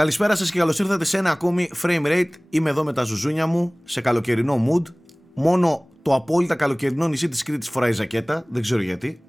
Καλησπέρα σας και καλώς ήρθατε σε ένα ακόμη frame rate. Είμαι εδώ με τα ζουζούνια μου σε καλοκαιρινό mood. Μόνο το απόλυτα καλοκαιρινό νησί της Κρήτης φοράει ζακέτα. Δεν ξέρω γιατί.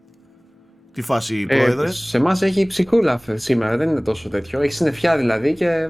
Τι φάση, Ε, πρόεδρε; σε εμάς έχει ψυχούλα φε- σήμερα, δεν είναι τόσο τέτοιο. Έχει συννεφιά δηλαδή και.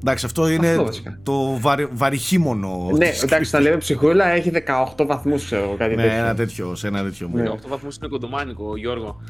Εντάξει, αυτό είναι Αυτό βασικά. το βαρι, βαρυχήμονο. ναι, της εντάξει, τα λέμε ψυχούλα, έχει 18 βαθμούς, ξέρω εγώ, κάτι Ναι, τέτοιο. ένα τέτοιο, σε ένα τέτοιο Ναι. mood. 8 βαθμούς είναι κοντομάνικο, Γιώργο.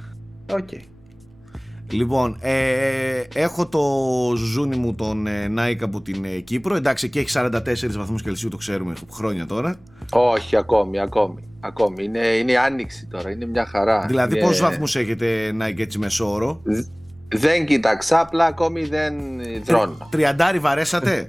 Οκ. Λοιπόν, ε, έχω το ζουζούνι μου τον ε, Nike από την ε, Κύπρο. Εντάξει, και έχει 44 βαθμούς Κελσίου, το ξέρουμε χρόνια τώρα. Όχι, ακόμη, ακόμη. Ακόμη. Είναι, είναι η άνοιξη τώρα, είναι μια χαρά. Δηλαδή, Είναι- πόσους βαθμούς έχετε Nike έτσι μεσόωρο. Δεν κοίταξα, απλά ακόμη δεν ιδρώνω. Τριαντάρι βαρέσατε;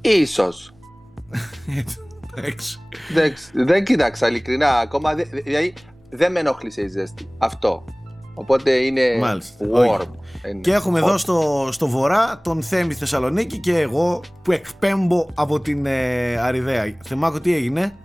Ίσως. Εντάξει. δεν, δεν κοίταξα, ειλικρινά. Ακόμα δεν, δηλαδή, δεν με ενόχλησε η ζέστη. Αυτό. Οπότε είναι Μάλιστα, warm. όχι. Είναι Και έχουμε hot. εδώ στο, στο βορρά τον Θέμη Θεσσαλονίκη και εγώ που εκπέμπω από την ε, Αριδαία. Θεμάκο, τι έγινε;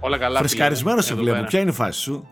Όλα καλά. Φρεσκαρισμένος σε πήγαινε, βλέπω. εδώ πέρα. Ποια είναι η φάση σου;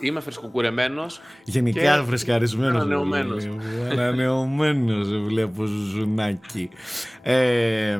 Είμαι φρεσκοκουρεμένος. Γενικά Και φρεσκαρισμένος. ανανεωμένος. Ανανεωμένος σε βλέπω ζουνάκι. Ε,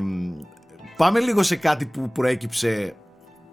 πάμε λίγο σε κάτι που προέκυψε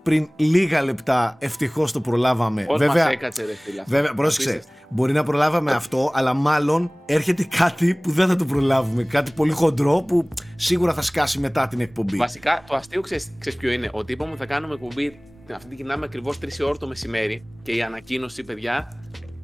πριν λίγα λεπτά. Ευτυχώς το προλάβαμε. Πώ μας έκατσε, ρε φίλε. αυτό. Βέβαια, πρόσεξε. Απίστευτο. Μπορεί να προλάβαμε αυτό, αλλά μάλλον έρχεται κάτι που δεν θα το προλάβουμε. Κάτι πολύ χοντρό που σίγουρα θα σκάσει μετά την εκπομπή. Βασικά, το αστείο ξέρεις ποιο είναι; Ότι είπαμε ότι θα κάνουμε εκπομπή. Αυτή την κοινάμε ακριβώς 3 ώρα το μεσημέρι. Και η ανακοίνωση, παιδιά,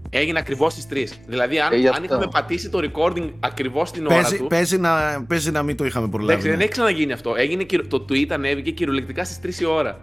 έγινε ακριβώς στις 3. Δηλαδή, αν, Ε, γι' αν αυτό. είχαμε πατήσει το recording ακριβώς την ώρα Παίζει, του. παίζει, να, παίζει να μην το είχαμε προλάβει. Εντάξει, δεν ναι. έχει ξαναγίνει αυτό. Έγινε, κυρο- το tweet ανέβηκε κυριολεκτικά στις 3 η ώρα.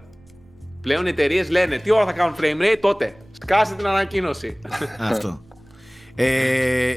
Πλέον οι εταιρείες λένε τι ώρα θα κάνουν frame rate, τότε. Σκάσε την ανακοίνωση. Αυτό. Ε,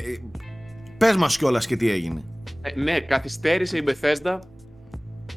πες μας κιόλας και τι έγινε. Ε, ναι, καθυστέρησε η Bethesda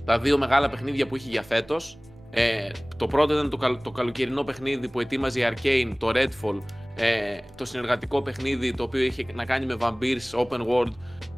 τα δύο μεγάλα παιχνίδια που είχε για φέτος. Ε, το πρώτο ήταν το, καλ- το καλοκαιρινό παιχνίδι που ετοίμαζε η Arcane, το Redfall. Ε, το συνεργατικό παιχνίδι το οποίο είχε να κάνει με Vampires Open World.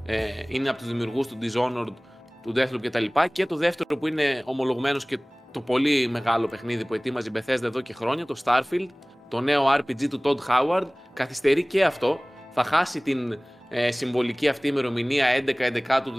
Ε, είναι από τους δημιουργούς του Dishonored, του Deathloop κτλ. Και το δεύτερο που είναι ομολογμένος και το πολύ μεγάλο παιχνίδι που ετοίμαζε η Bethesda εδώ και χρόνια, το Starfield, το νέο RPG του Todd Howard. Καθυστερεί και αυτό. Θα χάσει την ε, συμβολική αυτή ημερομηνία 11-11 του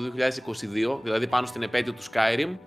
2022, δηλαδή πάνω στην επέτειο του Skyrim.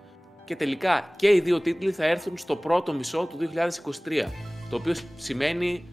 Και τελικά και οι δύο τίτλοι θα έρθουν στο πρώτο μισό του 2023. Το οποίο σημαίνει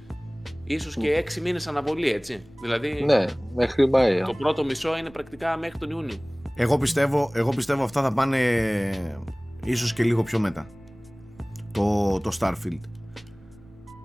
ίσως και 6 μήνες αναβολή, έτσι. Δηλαδή Ναι, μέχρι Μάιο. το πρώτο μισό είναι πρακτικά μέχρι τον Ιούνιο. Εγώ πιστεύω, εγώ πιστεύω αυτά θα πάνε ίσως και λίγο πιο μετά. Το, το Starfield.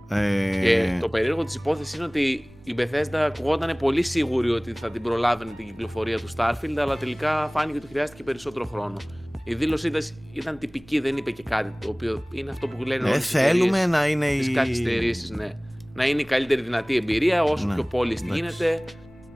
Ε, Και το περίεργο της υπόθεσης είναι ότι η Bethesda ακουγόταν πολύ σίγουρη ότι θα την προλάβαινε την κυκλοφορία του Starfield, αλλά τελικά φάνηκε ότι χρειάστηκε περισσότερο χρόνο. Η δήλωσή της ήταν τυπική, δεν είπε και κάτι το οποίο είναι αυτό που λένε ε, όλες οι θέλουμε εταιρείες, να είναι τις η... καθυστερήσεις, ναι. Να είναι η καλύτερη δυνατή εμπειρία, όσο Ναι, πιο πόλης εντάξει. γίνεται.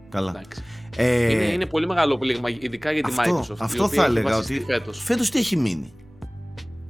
Καλά. Εντάξει. Ε, είναι, είναι πολύ μεγάλο πλήγμα, ειδικά για τη αυτό, Microsoft. η αυτό οποία θα έχει έλεγα βασιστεί ότι φέτος. φέτος τι έχει μείνει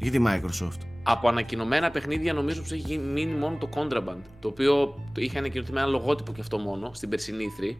για τη Microsoft. Από ανακοινωμένα παιχνίδια νομίζω πως έχει μείνει μόνο το Contraband, το οποίο το είχε ανακοινωθεί με ένα λογότυπο και αυτό μόνο στην περσινή E3,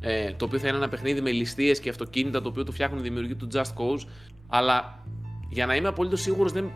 ε, το οποίο θα είναι ένα παιχνίδι με ληστείες και αυτοκίνητα το οποίο το φτιάχνουν οι δημιουργοί του Just Cause, αλλά για να είμαι απολύτως σίγουρος δεν,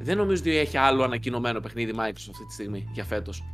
δεν νομίζω ότι έχει άλλο ανακοινωμένο παιχνίδι Microsoft αυτή τη στιγμή για φέτος.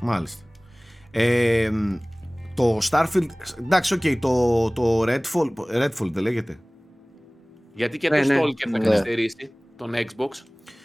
Μάλιστα. Ε, το Starfield, εντάξει, οκ, το, το Redfall, Redfall δεν λέγεται. Γιατί και Ναι, το ναι. Stalker θα Ναι. καθυστερήσει τον Xbox,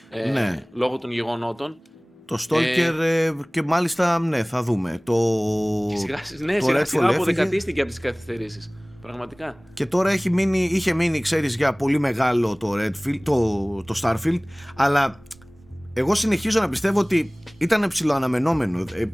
ε, Ναι. λόγω των γεγονότων. Το Stalker ε, και μάλιστα, ναι, θα δούμε. Το, Και σιγά, ναι, το σιγά, Redfall σιγά έφυγε. αποδεκατίστηκε από τις καθυστερήσεις. Πραγματικά. Και τώρα έχει μείνει, είχε μείνει, ξέρεις, για πολύ μεγάλο το, Redfield, το, το Starfield, αλλά εγώ συνεχίζω να πιστεύω ότι ήταν ψηλοαναμενόμενο. Ε,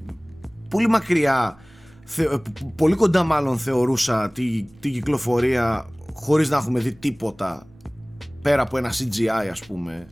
πολύ μακριά, θε, ε, πολύ κοντά μάλλον θεωρούσα τη, την κυκλοφορία χωρίς να έχουμε δει τίποτα πέρα από ένα CGI ας πούμε.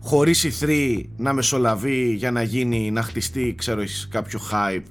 Χωρίς η 3 να μεσολαβεί για να γίνει, να χτιστεί ξέρω έχεις κάποιο hype.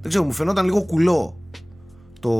Δεν ξέρω μου φαινόταν λίγο κουλό το,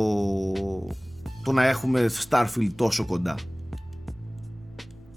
το να έχουμε Starfield τόσο κοντά.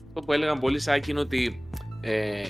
Αυτό που έλεγαν πολλοί Σάκη είναι ότι ε,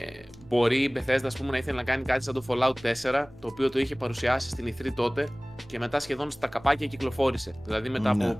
μπορεί η Bethesda ας πούμε, να ήθελε να κάνει κάτι σαν το Fallout 4, το οποίο το είχε παρουσιάσει στην E3 τότε και μετά σχεδόν στα καπάκια κυκλοφόρησε. Δηλαδή μετά Ναι. από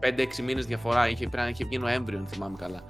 5-6 μήνες διαφορά, είχε, πρέπει να είχε βγει Νοέμβριο, αν θυμάμαι καλά.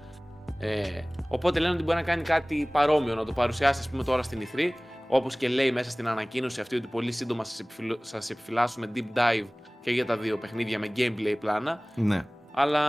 Ε, οπότε λένε ότι μπορεί να κάνει κάτι παρόμοιο, να το παρουσιάσει ας πούμε, τώρα στην E3, όπως και λέει μέσα στην ανακοίνωση αυτή ότι πολύ σύντομα σας, επιφυλ... σας επιφυλάσσουμε deep dive και για τα δύο παιχνίδια με gameplay πλάνα. Ναι. Αλλά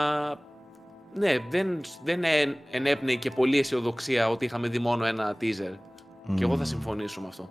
ναι, δεν, δεν ε- ενέπνεε και πολύ αισιοδοξία ότι είχαμε δει μόνο ένα teaser. Και εγώ θα συμφωνήσω με αυτό.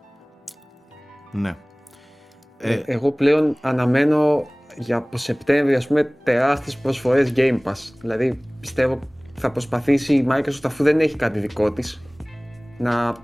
Ναι. Ε, Ε, εγώ πλέον αναμένω για από Σεπτέμβριο ας πούμε τεράστιες προσφορές Game Pass. Δηλαδή πιστεύω θα προσπαθήσει η Microsoft αφού δεν έχει κάτι δικό της να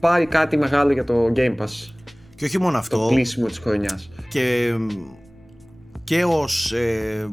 πάρει κάτι μεγάλο για το Game Pass. και όχι μόνο Το αυτό, κλείσιμο της χρονιάς. και, και ως ε,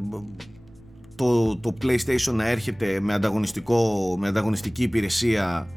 το, το PlayStation να έρχεται με, ανταγωνιστικό, με ανταγωνιστική υπηρεσία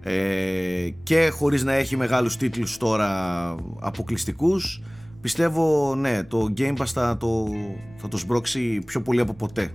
ε, και χωρίς να έχει μεγάλους τίτλους τώρα αποκλειστικούς πιστεύω ναι το Game Pass θα το, θα το σμπρώξει πιο πολύ από ποτέ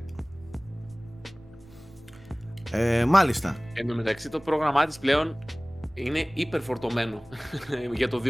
ε, μάλιστα Εν τω μεταξύ το πρόγραμμά της πλέον είναι υπερφορτωμένο για το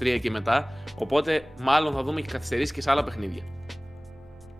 2023 και μετά, οπότε μάλλον θα δούμε και καθυστερήσεις και σε άλλα παιχνίδια.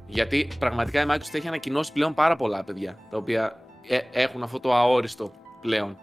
Γιατί πραγματικά η Microsoft έχει ανακοινώσει πλέον πάρα πολλά παιδιά, τα οποία ε, έχουν αυτό το αόριστο πλέον.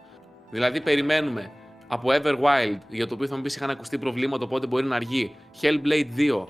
Δηλαδή περιμένουμε από Everwild, για το οποίο θα μου πεις είχαν ακουστεί προβλήματα, οπότε μπορεί να αργεί, Hellblade 2,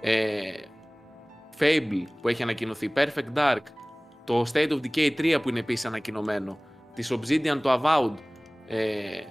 ε, Fable που έχει ανακοινωθεί, Perfect Dark, το State of Decay 3 που είναι επίσης ανακοινωμένο, της Obsidian το Avowed ε,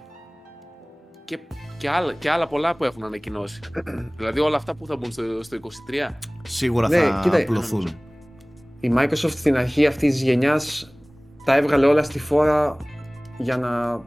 και, και, άλλα, και άλλα πολλά που έχουν ανακοινώσει. δηλαδή όλα αυτά που θα μπουν στο, στο 23. σίγουρα Ναι, θα κοίτα, απλωθούν Η Microsoft στην αρχή αυτής της γενιάς τα έβγαλε όλα στη φόρα για να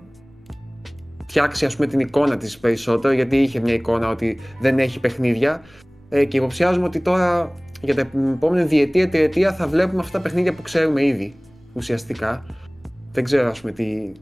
φτιάξει ας πούμε την εικόνα της περισσότερο γιατί είχε μια εικόνα ότι δεν έχει παιχνίδια ε, και υποψιάζουμε ότι τώρα για την επόμενη διετία, τριετία θα βλέπουμε αυτά τα παιχνίδια που ξέρουμε ήδη ουσιαστικά. Δεν ξέρω ας πούμε τι,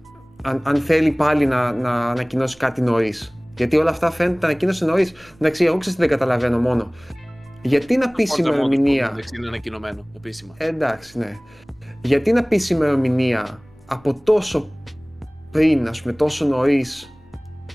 αν, αν θέλει πάλι να, να ανακοινώσει κάτι νωρίς. Γιατί όλα αυτά φαίνεται να ανακοίνωσε νωρί. Εντάξει, εγώ ξέρω τι δεν καταλαβαίνω μόνο. Γιατί να πεις Forza Motorsport, ημερομηνία; εντάξει, είναι ανακοινωμένο επίσημα. Ε, εντάξει, ναι. Γιατί να πεις ημερομηνία από τόσο πριν, ας πούμε, τόσο νωρίς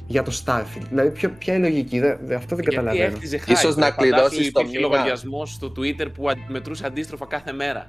για το Starfield; Δηλαδή, ποιο, ποια είναι η λογική, δε, δε- αυτό δεν Γιατί καταλαβαίνω. έχτιζε hype. Ίσως να ρε, φαντάσου κλειδώσεις το υπήρχε μήνα. λογαριασμός στο Twitter που αν- μετρούσε αντίστροφα κάθε μέρα.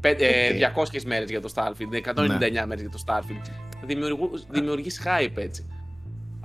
Πε- ε, 200 μέρες για το Starfield, 199 μέρες για το Starfield. Δημιουργού, δημιουργείς hype έτσι.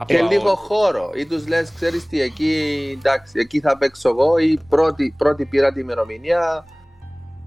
Και Από- λίγο χώρο. Ή τους λες, ξέρεις τι, εκεί, εντάξει, εκεί θα παίξω εγώ ή πρώτη, πρώτη πήρα τη ημερομηνία.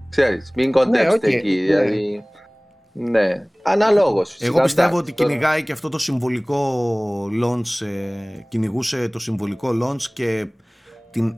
Ξέρεις, μην κοντέψετε οκ, εκεί. ναι. Δηλαδή. Ναι, αναλόγω. Εγώ πιστεύω ότι κυνηγάει και αυτό το συμβολικό launch, ε, κυνηγούσε το συμβολικό launch και την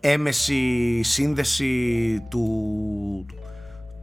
έμεση σύνδεση του,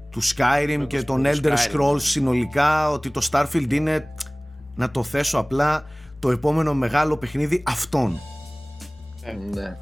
του Skyrim Με και το- των το Elder Skyrim. Scrolls συνολικά ότι το Starfield είναι, να το θέσω απλά, το επόμενο μεγάλο παιχνίδι αυτών. Ναι.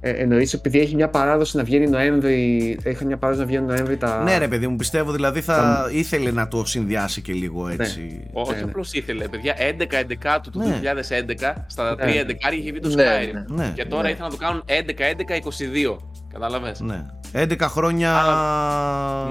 Ε, εννοείς επειδή έχει μια παράδοση να βγαίνει Νοέμβρη, έχει μια παράδοση να βγαίνει Νοέμβρη τα... Ναι ρε παιδί μου, πιστεύω δηλαδή θα ήθελε να το συνδυάσει και λίγο έτσι. Όχι Ναι, ναι. απλώς ήθελε, παιδιά. 11-11 του Ναι. 2011, στα Ναι. 3 11 είχε βγει το Ναι, Skyrim. ναι. Και τώρα Ναι. ήθελαν να το κάνουν 11-11-22. Κατάλαβες. Ναι. 11 χρόνια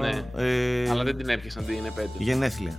Ναι. ε, Αλλά δεν την έπιασαν την επέτειο. γενέθλια.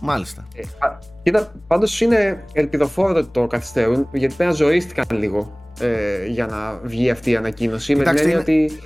Μάλιστα. Ε, α, κοίτα, πάντως είναι ελπιδοφόρο ότι το καθυστερούν, γιατί πέρα ζορίστηκαν λίγο ε, για να βγει αυτή η ανακοίνωση. Με την Κοιτάξτε, έννοια είναι- ότι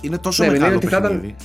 Είναι τόσο Ναι, με μεγάλο την έννοια ότι θα παιχνίδι.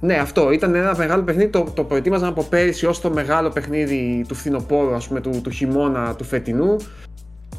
Ναι, αυτό ήταν ένα μεγάλο παιχνίδι. Το, το προετοίμαζαν από πέρυσι ως το μεγάλο παιχνίδι του φθινοπόρου, ας πούμε, του, του χειμώνα του φετινού.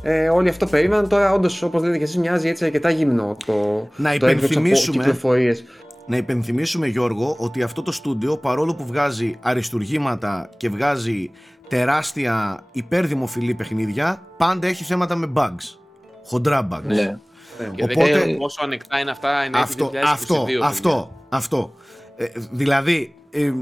Ε, όλοι αυτό περίμεναν. Τώρα, όντως, όπως λέτε και εσείς, μοιάζει έτσι αρκετά γυμνό το, Να το έβγαλε από υπενθυμίσουμε- κυκλοφορίες. Να υπενθυμίσουμε Γιώργο ότι αυτό το στούντιο παρόλο που βγάζει αριστουργήματα και βγάζει τεράστια υπερδημοφιλή παιχνίδια πάντα έχει θέματα με bugs. Χοντρά bugs. Ναι. Και δεν Οπότε- ξέρω πόσο ανεκτά είναι αυτά εν έτη Αυτό, 2022, αυτό, παιδιά. αυτό, αυτό. Ε, δηλαδή, ε,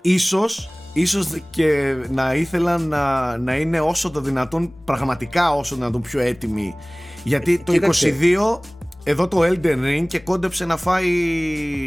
ίσως, ίσως και να ήθελαν να, να είναι όσο το δυνατόν, πραγματικά όσο το δυνατόν πιο έτοιμοι. Γιατί το κοίταξε. 22, εδώ το Elden Ring και κόντεψε να φάει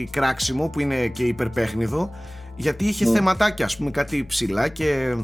κράξιμο που είναι και υπερπέχνιδο, γιατί είχε θεματάκια, ας πούμε κάτι ψηλά και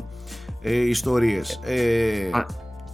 ε, ιστορίες. Ε, Α,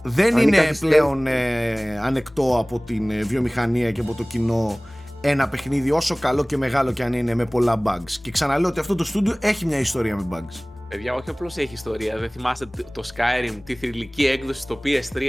δεν αν είναι κάτι πλέον ε, ανεκτό από την ε, βιομηχανία και από το κοινό ένα παιχνίδι όσο καλό και μεγάλο και αν είναι με πολλά bugs. Και ξαναλέω ότι αυτό το στούντιο έχει μια ιστορία με bugs. Παιδιά, όχι απλώς έχει ιστορία. Δεν θυμάστε τ- το Skyrim, τη θρηλυκή έκδοση στο PS3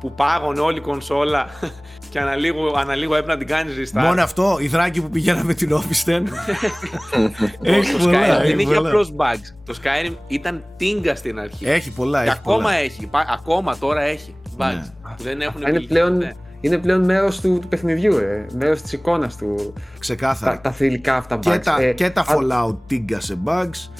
που πάγωνε όλη η κονσόλα και αναλύγω, αναλύγω έπρεπε να την κάνεις restart. Μόνο αυτό, η δράκη που πηγαίναμε την Όπισθεν. Όχι, το πολλά, Skyrim έχει δεν είχε πολλά. απλώς bugs. Το Skyrim ήταν τίνγκα στην αρχή. Έχει πολλά, και έχει ακόμα πολλά. έχει. πα- Ακόμα τώρα έχει bugs. Ναι. Που δεν έχουν είναι επιληθεί πλέον ποτέ. είναι πλέον μέρος του, του παιχνιδιού, ε. μέρος της εικόνας του. Ξεκάθαρα. Τα, τα θηλυκά αυτά bugs. και, τα, Ε, και τα α- Fallout τίγκα σε bugs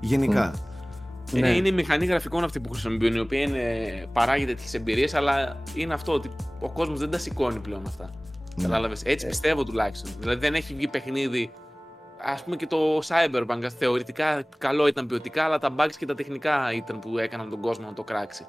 γενικά. Είναι, Ναι. είναι η μηχανή γραφικών αυτή που χρησιμοποιούν, η οποία είναι, παράγει τέτοιε εμπειρίες, αλλά είναι αυτό ότι ο κόσμος δεν τα σηκώνει πλέον αυτά. Ναι. Κατάλαβες. Ε. Έτσι πιστεύω τουλάχιστον. Δηλαδή δεν έχει βγει παιχνίδι. Α πούμε και το Cyberpunk θεωρητικά καλό ήταν ποιοτικά, αλλά τα bugs και τα τεχνικά ήταν που έκαναν τον κόσμο να το κράξει.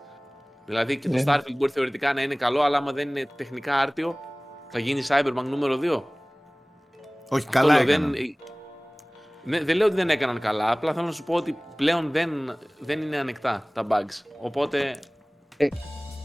Δηλαδή και το Ναι. Starfield μπορεί θεωρητικά να είναι καλό, αλλά άμα δεν είναι τεχνικά άρτιο, θα γίνει Cyberpunk νούμερο 2. Όχι, Αυτό καλά λέω, έκαναν. δεν, ναι, δεν λέω ότι δεν έκαναν καλά, απλά θέλω να σου πω ότι πλέον δεν, δεν είναι ανεκτά τα bugs. Οπότε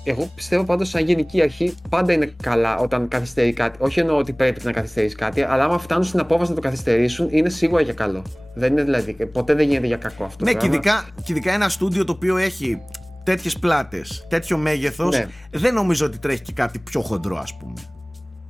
Εγώ πιστεύω πάντως σαν γενική αρχή πάντα είναι καλά όταν καθυστερεί κάτι. Όχι εννοώ ότι πρέπει να καθυστερήσει κάτι, αλλά άμα φτάνουν στην απόφαση να το καθυστερήσουν, είναι σίγουρα για καλό. Δεν είναι δηλαδή, ποτέ δεν γίνεται για κακό αυτό. Ναι, το και πράγμα. ειδικά, και ειδικά ένα στούντιο το οποίο έχει τέτοιες πλάτες, τέτοιο μέγεθος, Ναι. δεν νομίζω ότι τρέχει και κάτι πιο χοντρό, ας πούμε.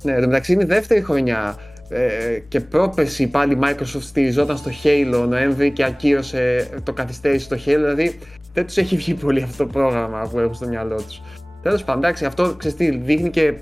Ναι, εν τω μεταξύ είναι η δεύτερη χρονιά ε, και πρόπεση πάλι η Microsoft στηριζόταν στο Halo Νοέμβρη και ακύρωσε το καθυστέρηση στο Halo. Δηλαδή δεν τους έχει βγει πολύ αυτό το πρόγραμμα που έχουν στο μυαλό τους. Τέλος πάντων, εντάξει, αυτό ξέρεις τι, δείχνει και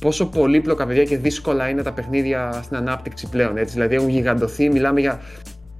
πόσο πολύπλοκα παιδιά και δύσκολα είναι τα παιχνίδια στην ανάπτυξη πλέον. Έτσι. Δηλαδή έχουν γιγαντωθεί, μιλάμε για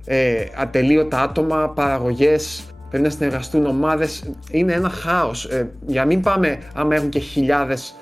ε, ατελείωτα άτομα, παραγωγές, πρέπει να συνεργαστούν ομάδες. Είναι ένα χάος. Ε, για να μην πάμε, άμα έχουν και χιλιάδες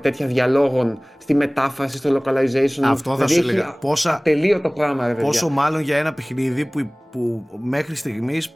τέτοια διαλόγων στη μετάφραση, στο localization. Αυτό θα Δηλαδή σου έχει έλεγα. Πόσα, Ατελείωτο πράγμα, ρε παιδιά. πόσο μάλλον για ένα παιχνίδι που, που μέχρι στιγμής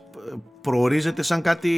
προορίζεται σαν κάτι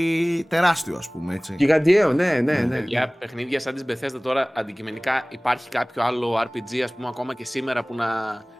τεράστιο, ας πούμε έτσι. Γιγαντιαίο, ναι, ναι, ναι. για παιχνίδια σαν τις Bethesda τώρα αντικειμενικά υπάρχει κάποιο άλλο RPG ας πούμε ακόμα και σήμερα που να,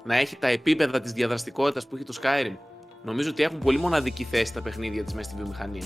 να έχει τα επίπεδα της διαδραστικότητας που έχει το Skyrim. Νομίζω ότι έχουν πολύ μοναδική θέση τα παιχνίδια της μέσα στη βιομηχανία.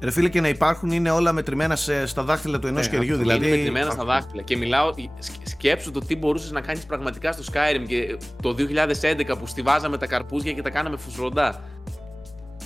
Ρε φίλε και να υπάρχουν είναι όλα μετρημένα σε, στα δάχτυλα του ενός Ναι, χεριού. αυτό Δηλαδή. Είναι μετρημένα στα δάχτυλα. Και μιλάω, σκ- σκέψου το τι μπορούσες να κάνεις πραγματικά στο Skyrim και το 2011 που στιβάζαμε τα καρπούζια και τα κάναμε Fus Ro Dah.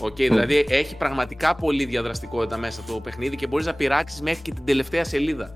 OK, δηλαδή έχει πραγματικά πολύ διαδραστικότητα μέσα το παιχνίδι και μπορείς να πειράξεις μέχρι και την τελευταία σελίδα.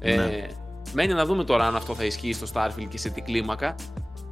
Ε, Ναι. μένει να δούμε τώρα αν αυτό θα ισχύει στο Starfield και σε τι κλίμακα.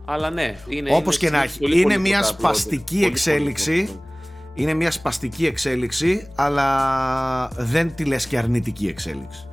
Αλλά ναι, είναι. Όπως είναι και να έχει. πολύ Είναι πολύπλοκα μια project. σπαστική Πολύ εξέλιξη. πολύπλοκα. Είναι μια σπαστική εξέλιξη, αλλά δεν τη λες και αρνητική εξέλιξη.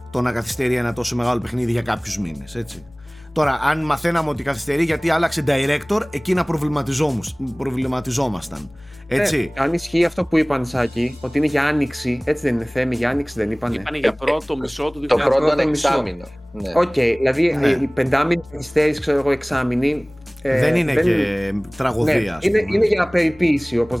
Το να καθυστερεί ένα τόσο μεγάλο παιχνίδι για κάποιους μήνες, έτσι. Τώρα, αν μαθαίναμε ότι καθυστερεί γιατί άλλαξε director, εκεί να προβληματιζόμους- προβληματιζόμασταν. Έτσι. Ε, αν ισχύει αυτό που είπαν, Σάκη, ότι είναι για άνοιξη, έτσι δεν είναι θέμη, για άνοιξη δεν είπανε. Είπανε για πρώτο μισό του 2020. Το πρώτο πρώτο μισό. εξάμηνο. Ναι. Οκ, δηλαδή Ναι. η πεντάμηνη καθυστέρησης, ξέρω εγώ, εξάμηνη. Ε, δεν είναι και τραγωδία. Ναι, ας είναι, πούμε. είναι για περιποίηση, όπως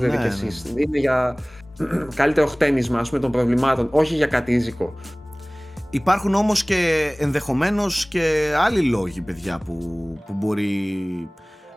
λέτε Ναι, κι ναι. εσείς. Είναι για καλύτερο χτένισμα ας πούμε, των προβλημάτων, όχι για κάτι τζίζικο. Υπάρχουν όμως και ενδεχομένως και άλλοι λόγοι παιδιά που, που μπορεί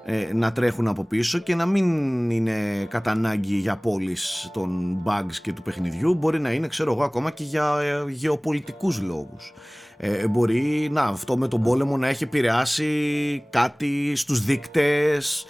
ε, να τρέχουν από πίσω και να μην είναι κατά ανάγκη για polish των bugs και του παιχνιδιού μπορεί να είναι ξέρω εγώ ακόμα και για ε, γεωπολιτικούς λόγους ε, μπορεί να αυτό με τον πόλεμο να έχει επηρεάσει κάτι στους δείκτες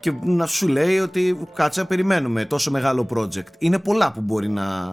και να σου λέει ότι κάτσε να περιμένουμε τόσο μεγάλο project είναι πολλά που μπορεί να,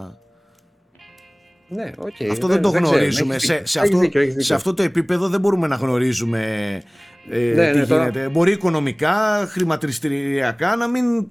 Ναι, οκ. αυτό δεν, το ξέρω, γνωρίζουμε. έχεις Σε, δίκιο. σε, Έχεις αυτό, δίκιο, έχεις δίκιο. σε αυτό το επίπεδο δεν μπορούμε να γνωρίζουμε ε, Ναι, τι ναι, τώρα- γίνεται. Μπορεί οικονομικά, χρηματιστηριακά να μην,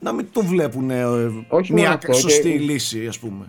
να μην το βλέπουν ε, Όχι μια μόνο αυτό, σωστή και- λύση ας πούμε.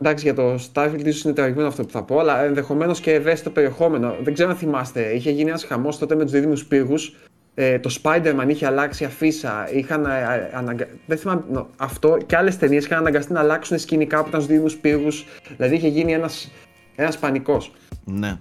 Εντάξει, για το Starfield ίσως είναι τραγικό αυτό που θα πω, αλλά ενδεχομένως και ευαίσθητο περιεχόμενο. Δεν ξέρω αν θυμάστε, είχε γίνει ένας χαμός τότε με τους δίδυμους πύργους. Ε, το Spider-Man είχε αλλάξει αφίσα. Είχαν, ε, ε, αναγκα... Δεν θυμάμαι νο, αυτό και άλλες ταινίες είχαν αναγκαστεί να αλλάξουν σκηνικά που ήταν στους δίδυμους πύργους. Δηλαδή είχε γίνει ένας ένας πανικός. Ναι.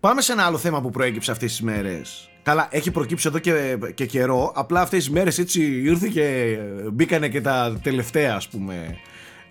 Πάμε σε ένα άλλο θέμα που προέκυψε αυτές τις μέρες. Καλά, έχει προκύψει εδώ και, και καιρό. Απλά αυτές τις μέρες έτσι ήρθε και μπήκανε και τα τελευταία ας πούμε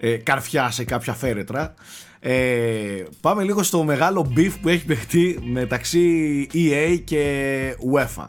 ε, καρφιά σε κάποια φέρετρα. Ε, πάμε λίγο στο μεγάλο beef που έχει παιχτεί μεταξύ EA και UEFA.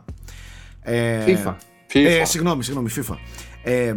Ε, FIFA. Ε, FIFA. συγγνώμη, συγγνώμη, FIFA. Ε,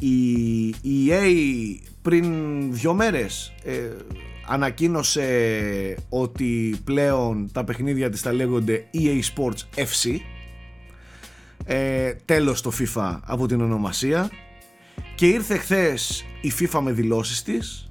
η, η EA πριν δύο μέρες ε, ανακοίνωσε ότι πλέον τα παιχνίδια της θα λέγονται EA Sports FC ε, τέλος το FIFA από την ονομασία και ήρθε χθες η FIFA με δηλώσεις της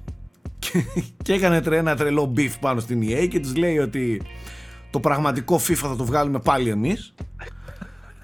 και, και έκανε τρε- ένα τρελό beef πάνω στην EA και τους λέει ότι το πραγματικό FIFA θα το βγάλουμε πάλι εμείς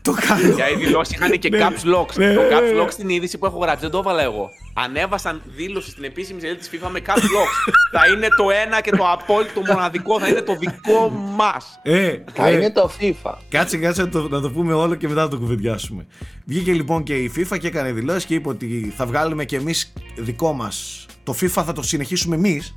Το κάνω. Για οι δηλώσεις είχαν και Ναι. caps locks. Ναι, το ναι, caps ναι. lock στην είδηση που έχω γράψει δεν το έβαλα εγώ. Ανέβασαν δήλωση στην επίσημη σελίδα της FIFA με caps locks. θα είναι το ένα και το απόλυτο μοναδικό, θα είναι το δικό μας. Ε, Θα ε, είναι το FIFA. Κάτσε, κάτσε να το, να το πούμε όλο και μετά να το κουβεντιάσουμε. Βγήκε λοιπόν και η FIFA και έκανε δηλώσεις και είπε ότι θα βγάλουμε και εμείς δικό μας. Το FIFA θα το συνεχίσουμε εμείς.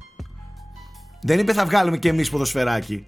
Δεν είπε θα βγάλουμε και εμείς ποδοσφαιράκι.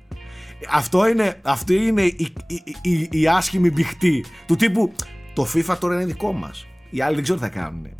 Αυτό είναι, αυτή είναι η, η, η, η άσχημη μπηχτή του τύπου το FIFA τώρα είναι δικό μας. Οι άλλοι δεν ξέρω τι θα κάνουν.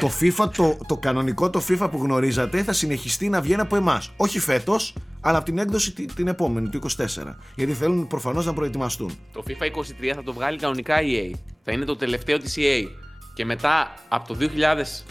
Το FIFA, το, το κανονικό το FIFA που γνωρίζατε θα συνεχιστεί να βγαίνει από εμάς. Όχι φέτος, αλλά από την έκδοση την, την επόμενη, του 24. Γιατί θέλουν προφανώς να προετοιμαστούν. Το FIFA 23 θα το βγάλει κανονικά EA. Θα είναι το τελευταίο της EA. Και μετά από το 2000,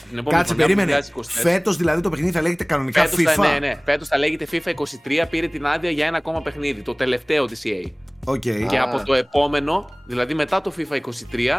την επόμενη Κάτσε, χρονιά, περίμενε. 2024, Φέτος δηλαδή το παιχνίδι θα λέγεται κανονικά Φέτος FIFA. θα, ναι, ναι. Φέτος θα λέγεται FIFA 23, πήρε την άδεια για ένα ακόμα παιχνίδι, το τελευταίο της EA. OK. Και Α. από το επόμενο, δηλαδή μετά το FIFA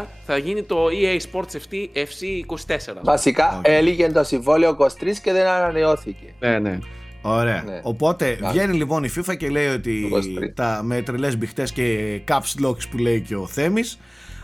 23, θα γίνει το EA Sports FC 24. Βασικά Οκ. έληγε το συμβόλαιο 23 και δεν ανανεώθηκε. Ναι, ναι. Ωραία. Ναι. Οπότε Ναι. βγαίνει λοιπόν η FIFA και λέει ότι Το 23. τα, με τρελές μπιχτέ και caps locks που λέει και ο Θέμης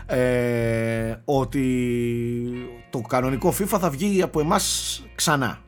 ε, ότι το κανονικό FIFA θα βγει από εμάς ξανά.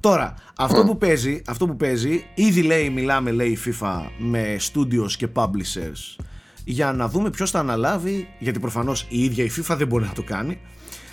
Τώρα, αυτό που παίζει, αυτό που παίζει, ήδη λέει, μιλάμε λέει η FIFA με studios και publishers για να δούμε ποιος θα αναλάβει, γιατί προφανώς η ίδια η FIFA δεν μπορεί να το κάνει,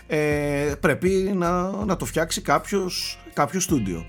ε, πρέπει να, να το φτιάξει κάποιος, κάποιο studio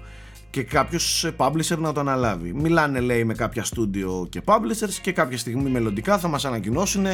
και κάποιος publisher να το αναλάβει. Μιλάνε λέει με κάποια studio και publishers και κάποια στιγμή μελλοντικά θα μας ανακοινώσουν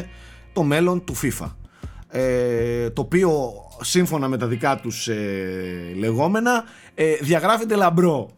το μέλλον του FIFA. Ε, το οποίο σύμφωνα με τα δικά τους ε, λεγόμενα ε, διαγράφεται λαμπρό.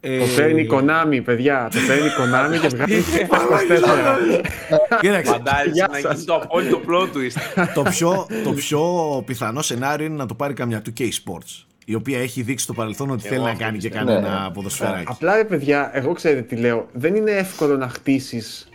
Ε, Το παίρνει η Konami, παιδιά. Το παίρνει η Konami και βγάζει FIFA 24. Κοίταξε, Φαντάζεσαι Γεια να σας. γίνει το απόλυτο plot twist. το, πιο, το πιο πιθανό σενάριο είναι να το πάρει καμιά 2K Sports η οποία έχει δείξει στο παρελθόν ότι Εγώ θέλει να αυτό κάνει και πιστεύω. κάνει Ναι. ένα ποδοσφαιράκι. Απλά ρε παιδιά, εγώ ξέρετε τι λέω. Δεν είναι εύκολο να χτίσεις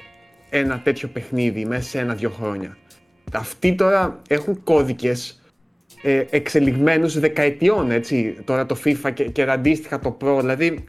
ένα τέτοιο παιχνίδι μέσα σε ένα-δύο χρόνια. Αυτοί τώρα έχουν κώδικες ε, εξελιγμένους δεκαετιών, έτσι. Τώρα το FIFA και, και αντίστοιχα το Pro. Δηλαδή,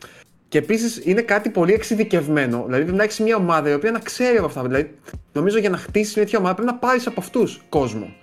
και επίσης είναι κάτι πολύ εξειδικευμένο. Δηλαδή, πρέπει να έχεις μια ομάδα η οποία να ξέρει από αυτά. Δηλαδή, νομίζω για να χτίσει μια τέτοια ομάδα πρέπει να πάρεις από αυτούς κόσμο.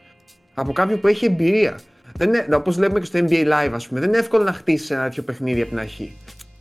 Από κάποιον που έχει εμπειρία. Δεν είναι, όπως βλέπουμε και στο NBA Live, ας πούμε, δεν είναι εύκολο να χτίσεις ένα τέτοιο παιχνίδι από την αρχή.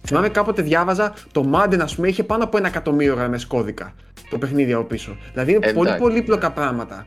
Θυμάμαι κάποτε διάβαζα το Madden, ας πούμε, είχε πάνω από ένα εκατομμύριο γραμμές κώδικα το παιχνίδι από πίσω. Δηλαδή είναι πολύ Εντάξει. πολύπλοκα πράγματα.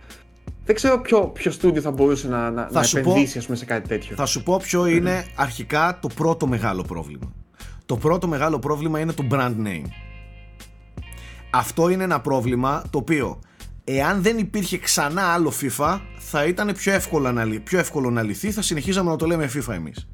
Δεν ξέρω ποιο, ποιο στούντιο θα μπορούσε να, να, να σου πω- επενδύσει ας πούμε, σε κάτι τέτοιο. Θα σου πω ποιο είναι αρχικά το πρώτο μεγάλο πρόβλημα. Το πρώτο μεγάλο πρόβλημα είναι το brand name. Αυτό είναι ένα πρόβλημα το οποίο εάν δεν υπήρχε ξανά άλλο FIFA θα ήταν πιο εύκολο να, λυ- πιο εύκολο να λυθεί, θα συνεχίζαμε να το λέμε FIFA εμείς.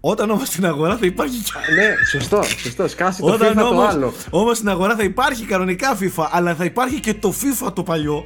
Όταν όμως στην αγορά θα υπάρχει κι ναι, σωστό, σωστό. Σκάσει το Όταν FIFA το όμως, άλλο. όμως στην αγορά θα υπάρχει κανονικά FIFA, αλλά θα υπάρχει και το FIFA το παλιό.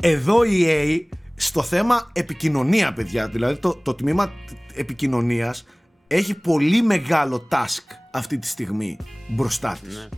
Εδώ η EA στο θέμα επικοινωνία, παιδιά, δηλαδή το, το τμήμα επικοινωνίας έχει πολύ μεγάλο task αυτή τη στιγμή μπροστά της.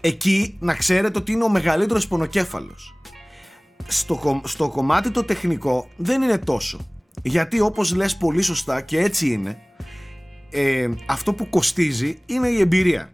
Εκεί να ξέρετε ότι είναι ο μεγαλύτερος πονοκέφαλος. Στο, κομ- στο κομμάτι το τεχνικό δεν είναι τόσο. Γιατί όπως λες πολύ σωστά και έτσι είναι, ε, αυτό που κοστίζει είναι η εμπειρία.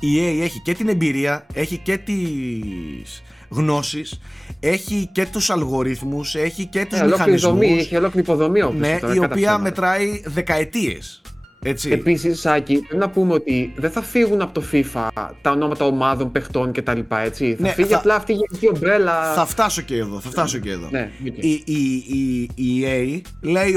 Η EA έχει και την εμπειρία, έχει και τις γνώσεις, έχει και τους αλγορίθμους, έχει και τους Ε, ολόκληρη μηχανισμούς. δομή, έχει ολόκληρη υποδομή ο ναι, η οποία μετράει δεκαετίες. Έτσι. Επίσης, Σάκη, πρέπει να πούμε ότι δεν θα φύγουν από το FIFA τα ονόματα ομάδων, παιχτών κτλ. Έτσι. Ναι, θα φύγει θα- απλά αυτή η γενική ομπρέλα. Θα φτάσω και εδώ, θα φτάσω και εδώ. Ναι, οκ. η, η, η, η EA λέει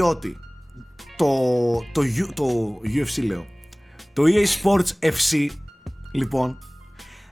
ότι το, το, U- το UFC λέω το EA Sports FC λοιπόν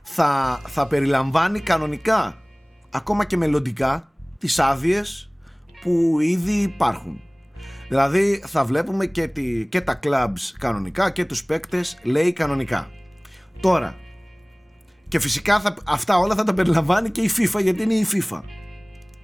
θα, θα περιλαμβάνει κανονικά ακόμα και μελλοντικά τις άδειες που ήδη υπάρχουν δηλαδή θα βλέπουμε και, τη, και τα clubs κανονικά και τους παίκτες λέει κανονικά τώρα και φυσικά θα, αυτά όλα θα τα περιλαμβάνει και η FIFA γιατί είναι η FIFA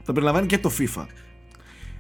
θα περιλαμβάνει και το FIFA.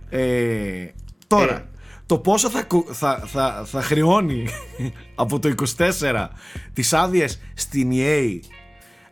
Ε, τώρα, Ε. το πόσο θα, κο- θα, θα, θα χρεώνει από το 24 τις άδειες στην EA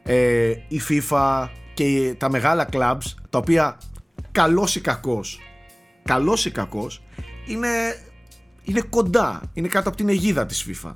ε, η FIFA και τα μεγάλα clubs τα οποία καλός ή κακός καλός ή κακός είναι, είναι κοντά είναι κάτω από την αιγίδα της FIFA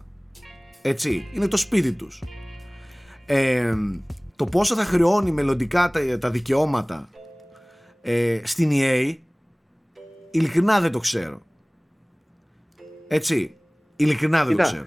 έτσι είναι το σπίτι τους ε, το πόσο θα χρεώνει μελλοντικά τα, τα δικαιώματα ε, στην EA ειλικρινά δεν το ξέρω. Έτσι, ειλικρινά δεν Κοίτα, το ξέρω.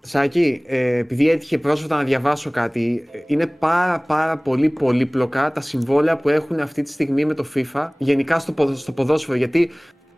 Σάκη, ε, επειδή έτυχε πρόσφατα να διαβάσω κάτι, ε, είναι πάρα πάρα πολύ πολύπλοκα τα συμβόλαια που έχουν αυτή τη στιγμή με το FIFA, γενικά στο, ποδο- στο ποδόσφαιρο, γιατί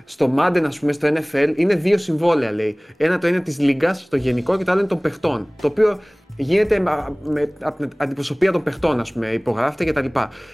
στο Madden, ας πούμε, στο NFL, είναι δύο συμβόλαια, λέει. Ένα το είναι της Λίγκας, το γενικό, και το άλλο είναι των παιχτών. Το οποίο γίνεται με, με, από την αντιπροσωπεία των παιχτών, ας πούμε, υπογράφεται κτλ.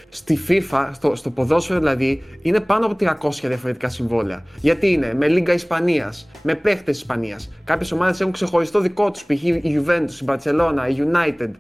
Στη FIFA, στο, στο ποδόσφαιρο δηλαδή, είναι πάνω από 300 διαφορετικά συμβόλαια. Γιατί είναι; Με Λίγκα Ισπανίας, με παίχτες Ισπανίας. Κάποιες ομάδες έχουν ξεχωριστό δικό τους, π.χ. η Juventus, η Barcelona, η United.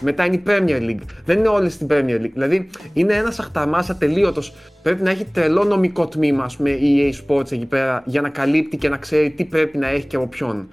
Μετά είναι η Premier League. Δεν είναι όλες στην Premier League. Δηλαδή είναι ένας αχταμάς ατελείωτος. Πρέπει να έχει τρελό νομικό τμήμα, ας πούμε, η EA Sports εκεί πέρα για να καλύπτει και να ξέρει τι πρέπει να έχει και από ποιον.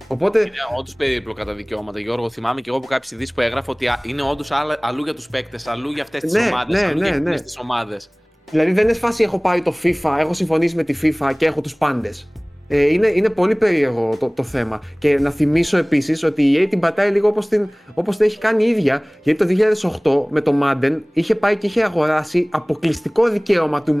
Οπότε. Είναι όντως περίπλοκα τα δικαιώματα, Γιώργο. Θυμάμαι και εγώ από κάποιες ειδήσεις που έγραφα ότι α, είναι όντως αλλού για τους παίκτες, αλλού για αυτές τις Ναι, ομάδες, ναι, αλλού ναι, για ναι. αυτές τις ομάδες. Δηλαδή δεν είναι σφάση έχω πάρει το FIFA, έχω συμφωνήσει με τη FIFA και έχω τους πάντες. Ε, είναι, είναι πολύ περίεργο το, το θέμα. Και να θυμίσω επίσης ότι η EA την πατάει λίγο όπως την, όπως την έχει κάνει η ίδια. Γιατί το 2008 με το Madden είχε πάει και είχε αγοράσει αποκλειστικό δικαίωμα του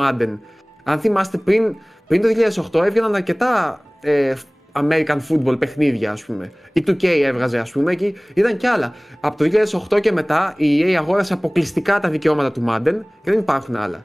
Madden. Αν θυμάστε πριν, πριν το 2008 έβγαιναν αρκετά ε, American football παιχνίδια ας πούμε. Η 2K έβγαζε ας πούμε και ήταν κι άλλα. Από το 2008 και μετά η EA αγόρασε αποκλειστικά τα δικαιώματα του Madden και δεν υπάρχουν άλλα.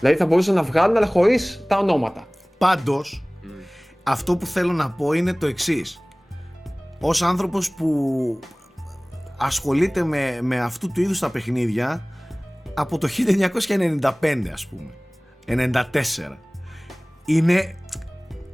Δηλαδή θα μπορούσαν να βγάλουν αλλά χωρίς τα ονόματα. Πάντως, αυτό που θέλω να πω είναι το εξής. Ως άνθρωπος που ασχολείται με, με αυτού του είδους τα παιχνίδια από το 1995 ας πούμε, 94, είναι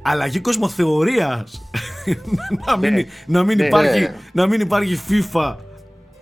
αλλαγή κοσμοθεωρίας να μην, Ναι. να μην Ναι. υπάρχει, Ναι. να μην υπάρχει FIFA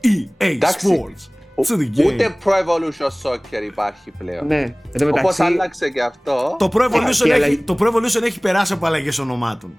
EA Εντάξει. Sports to the game. Ούτε Pro Evolution Soccer υπάρχει πλέον. Ναι, εν τω Όπως μεταξύ, άλλαξε και αυτό. Το Pro Evolution, και έχει, αλλαγή- το Pro Evolution έχει περάσει από αλλαγές ονομάτων.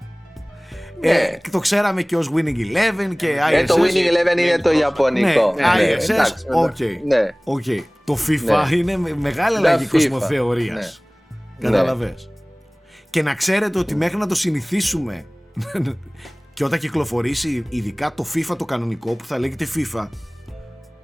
Ναι. Ε, και το ξέραμε και ως Winning Eleven και ISS. Ε, το Winning Eleven είναι το Ιαπωνικό. Ναι, Ναι, ISS, εντάξει, οκ. Ναι. Οκ. Το FIFA Ναι. είναι με- μεγάλη Ναι, αλλαγή FIFA. κοσμοθεωρίας. Ναι. Κατάλαβες. Και να ξέρετε ότι μέχρι να το συνηθίσουμε και όταν κυκλοφορήσει ειδικά το FIFA το κανονικό που θα λέγεται FIFA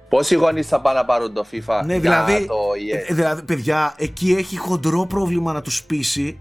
Πόσοι γονείς θα πάνε να πάρουν το FIFA Ναι, για δηλαδή, το EA; ε, δηλαδή, παιδιά, εκεί έχει χοντρό πρόβλημα να τους πείσει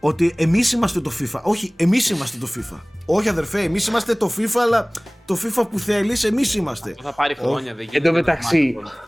ότι εμείς είμαστε το FIFA. Όχι, εμείς είμαστε το FIFA. Όχι, αδερφέ, εμείς είμαστε το FIFA, αλλά το FIFA που θέλεις, εμείς είμαστε. Αυτό θα πάρει χρόνια, δεν γίνεται. Εν τω μεταξύ, να μάθε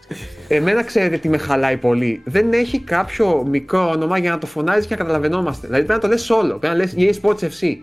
εμένα ξέρετε τι με χαλάει πολύ. Δεν έχει κάποιο μικρό όνομα για να το φωνάζεις και να καταλαβαινόμαστε. Δηλαδή πρέπει να το λες όλο. Πρέπει να λες EA Sports FC.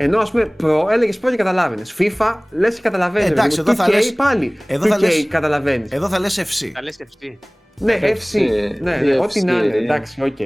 Ενώ ας πούμε Pro έλεγες Pro και καταλάβαινες. FIFA λες και καταλαβαίνεις. Ε, εντάξει, εδώ θα λες- πάλι. εδώ θα 2K λες- καταλαβαίνεις. Εδώ θα λες FC. Θα λες και αυτή. Ναι, FC. Ναι, ναι, FC, ό,τι να είναι. ναι. Εντάξει, οκ.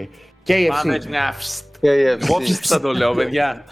Και Πάμε FC. έτσι μια φστ. KFC. Εγώ φστ θα το λέω, παιδιά.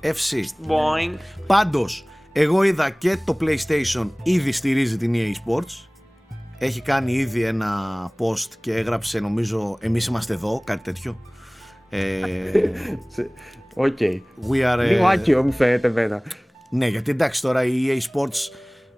FC. Boing. Πάντως, εγώ είδα και το PlayStation ήδη στηρίζει την EA Sports. Έχει κάνει ήδη ένα post και έγραψε νομίζω εμείς είμαστε εδώ, κάτι τέτοιο. Ε, OK. we are, ε, Λίγο άκυρο μου φαίνεται εμένα. Ναι, γιατί εντάξει τώρα η EA Sports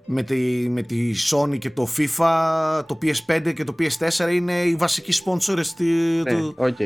με τη, με τη Sony και το FIFA, το PS5 και το PS4 είναι οι βασικοί sponsors στη, Ναι, του... οκ.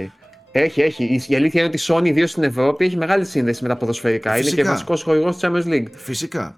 Έχει, έχει. Η- Η αλήθεια είναι ότι η Sony, ιδίω στην Ευρώπη, έχει μεγάλη σύνδεση με τα ποδοσφαιρικά. Είναι και Φυσικά. βασικός χορηγός της Champions League. Φυσικά.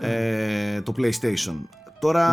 Ε, το PlayStation. Τώρα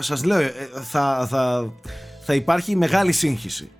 σας λέω, ε, θα, θα, θα υπάρχει μεγάλη σύγχυση.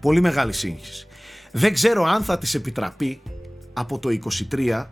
Πολύ μεγάλη σύγχυση. Δεν ξέρω αν θα της επιτραπεί από το 23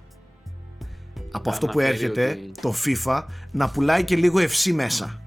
από αυτό που αναφέρει έρχεται ότι- το FIFA να πουλάει και λίγο FC μέσα.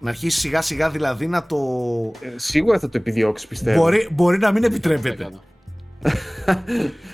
Να αρχίσει σιγά σιγά δηλαδή να το... Ε, σίγουρα θα το επιδιώξει, πιστεύω. Μπορεί, μπορεί να μην επιτρέπεται.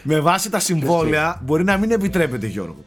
Με βάση τα συμβόλαια μπορεί να μην επιτρέπεται Γιώργο.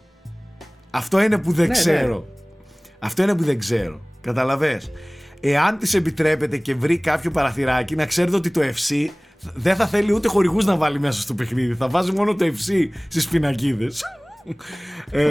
Αυτό είναι που δεν Ναι, ξέρω. Αυτό είναι που δεν ξέρω. Καταλαβες. Εάν της επιτρέπεται και βρει κάποιο παραθυράκι να ξέρετε ότι το FC δεν θα θέλει ούτε χορηγούς να βάλει μέσα στο παιχνίδι. Θα βάζει μόνο το FC στις πινακίδες. ε,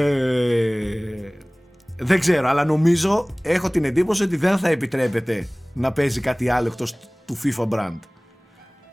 δεν ξέρω, αλλά νομίζω, έχω την εντύπωση ότι δεν θα επιτρέπεται να παίζει κάτι άλλο εκτός του FIFA brand.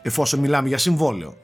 Εφόσον μιλάμε για συμβόλαιο.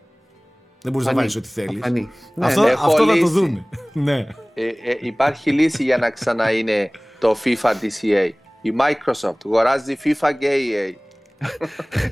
Δεν μπορείς να Φανεί. βάλεις ό,τι θέλεις. Φανεί. Ναι, Αυτό, ναι. Έχω αυτό θα το λύση. δούμε. ναι. Ε, ε, υπάρχει λύση για να ξανά είναι το FIFA της EA. Η Microsoft αγοράζει FIFA και EA.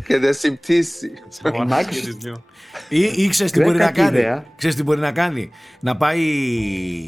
Και δεν συμπτήσει. Σαββάνα και τις δύο. Ή, ή ξέρεις τι Δεν μπορεί να κακή κάνει. ιδέα. Ξέρεις τι μπορεί να κάνει. Να πάει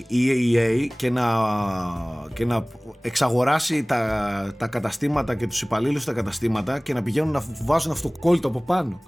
η EA και να, και να εξαγοράσει τα, τα καταστήματα και τους υπαλλήλους στα καταστήματα και να πηγαίνουν να βάζουν αυτοκόλλητο από πάνω.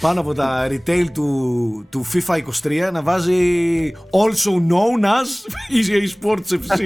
Πάνω από τα retail του, του FIFA 23 να βάζει also known as EA Sports FC.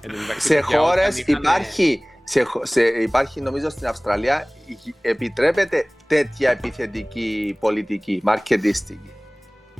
Εν τω μεταξύ, σε παιδιά, χώρες όταν είχαν- υπάρχει, σε, χω- σε, υπάρχει, νομίζω στην Αυστραλία, η- επιτρέπεται τέτοια επιθετική πολιτική, μαρκετίστικη.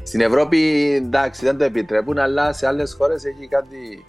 Στην Ευρώπη, εντάξει, δεν το επιτρέπουν, αλλά σε άλλες χώρες έχει κάτι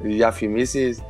διαφημίσεις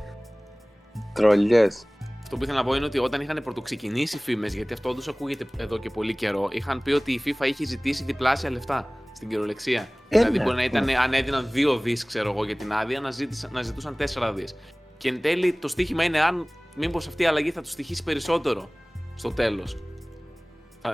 τρολιές. Αυτό που ήθελα να πω είναι ότι όταν είχαν πρωτοξεκινήσει οι φήμες, γιατί αυτό όντως ακούγεται εδώ και πολύ καιρό, είχαν πει ότι η FIFA είχε ζητήσει διπλάσια λεφτά στην κυριολεξία. Ε, δηλαδή, ναι. μπορεί να ήταν, αν έδιναν 2 δις, ξέρω εγώ, για την άδεια, να, ζήτησαν, να ζητούσαν 4 δις. Και εν τέλει το στοίχημα είναι αν μήπως αυτή η αλλαγή θα τους στοιχήσει περισσότερο στο τέλος.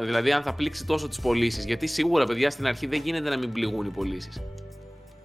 Δηλαδή, αν θα πλήξει τόσο τις πωλήσεις. Γιατί σίγουρα, παιδιά, στην αρχή δεν γίνεται να μην πληγούν οι πωλήσεις.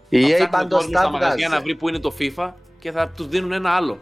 Η Θα EA ψάχνει ο πάντως κόσμος τα στα μαγαζιά βγάζει. να βρει που είναι το FIFA και θα τους δίνουν ένα άλλο.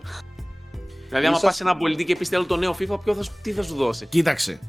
δηλαδή, άμα Ίσως- πας σε ένα πολιτή και πεις θέλω το νέο FIFA, ποιο θα, σου- τι θα σου δώσει; Κοίταξε.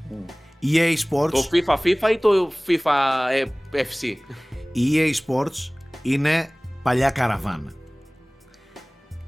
EA Sports Το FIFA FIFA ή το FIFA ε, FC. η EA Sports είναι παλιά καραβάνα.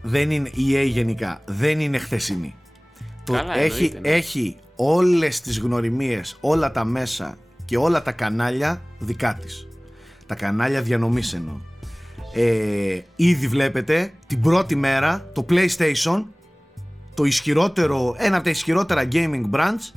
Δεν είναι EA γενικά. Δεν είναι χθεσινή. Το Καλά, έχει, εννοείται, ναι. έχει όλες τις γνωριμίες, όλα τα μέσα και όλα τα κανάλια δικά της. Τα κανάλια διανομής εννοώ. Ε, ήδη βλέπετε την πρώτη μέρα το PlayStation, το ισχυρότερο, ένα από τα ισχυρότερα gaming brands,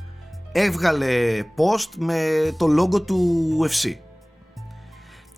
έβγαλε post με το logo του UFC.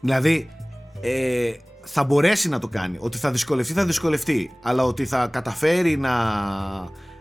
Δηλαδή, ε, θα μπορέσει να το κάνει. Ότι θα δυσκολευτεί, θα δυσκολευτεί. Αλλά ότι θα καταφέρει να,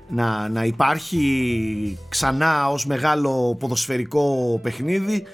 να, να υπάρχει ξανά ως μεγάλο ποδοσφαιρικό παιχνίδι,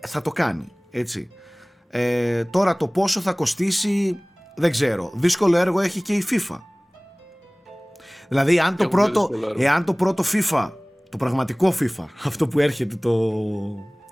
θα το κάνει. Έτσι. Ε, τώρα το πόσο θα κοστίσει, δεν ξέρω. Δύσκολο έργο έχει και η FIFA. Δηλαδή, αν το, Έχουμε πρώτο, δύσκολο έργο. εάν το πρώτο FIFA, το πραγματικό FIFA, αυτό που έρχεται το...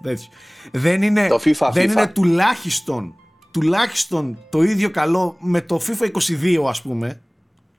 Έτσι, δεν είναι, Το FIFA, δεν FIFA. είναι τουλάχιστον, τουλάχιστον το ίδιο καλό με το FIFA 22 ας πούμε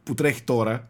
που τρέχει τώρα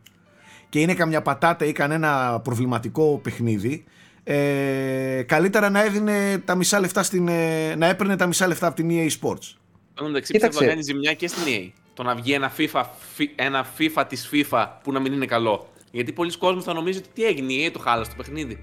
και είναι καμιά πατάτα ή κανένα προβληματικό παιχνίδι ε, καλύτερα να έδινε τα μισά λεφτά στην, ε, να έπαιρνε τα μισά λεφτά από την EA Sports Εν τω μεταξύ, Κοίταξε. πιστεύω να κάνει ζημιά και στην EA. Το να βγει ένα FIFA, φι- ένα FIFA της FIFA που να μην είναι καλό. Γιατί πολλοί κόσμοι θα νομίζουν ότι τι έγινε, η EA το χάλασε το παιχνίδι.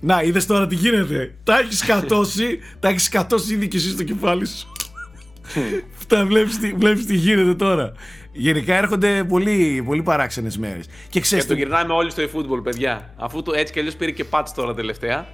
Να είδες τώρα τι γίνεται τα έχεις κατώσει τα έχεις κατώσει ήδη και εσύ στο κεφάλι σου Αυτά βλέπεις τι, βλέπεις τι γίνεται τώρα Γενικά έρχονται πολύ, πολύ παράξενες μέρες Και Και ξέρεις το τι- γυρνάμε όλοι στο eFootball, παιδιά. Αφού το έτσι κι αλλιώς πήρε και patch τώρα τελευταία.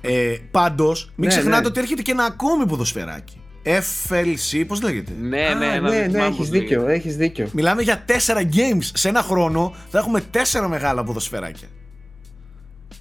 Ε, Πάντως, μην Ναι, ξεχνάτε ναι. ότι έρχεται και ένα ακόμη ποδοσφαιράκι. FLC, πώς λέγεται; Ναι, Α, ναι, ένα ναι, δεν ναι, θυμάμαι έχεις πώς δίκιο, λέγεται. έχεις δίκιο. Μιλάμε για τέσσερα games. Σε ένα χρόνο θα έχουμε τέσσερα μεγάλα ποδοσφαιράκια.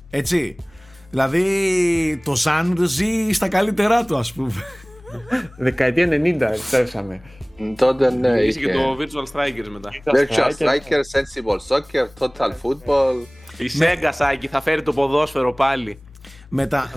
Έτσι. Δηλαδή το Ζαν ζει στα καλύτερά του, ας πούμε. Δεκαετία 90 επιστρέψαμε. Τότε ναι, Είχε και είχε το Virtual Strikers μετά. Virtual Striker, Sensible Soccer, Total Football. Η Sega Σάκη θα φέρει το ποδόσφαιρο πάλι. Μετά.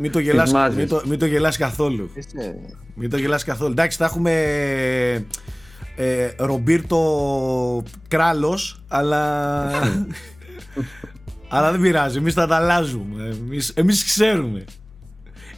μην, το γελάς, Θυμάζεις. μην, το, μην το γελάς καθόλου. Είσαι- Μην το γελάς καθόλου. Εντάξει, θα έχουμε ε, Ρομπίρτο Κράλος, αλλά... αλλά δεν πειράζει, εμείς θα τα αλλάζουμε. Εμείς, εμείς ξέρουμε.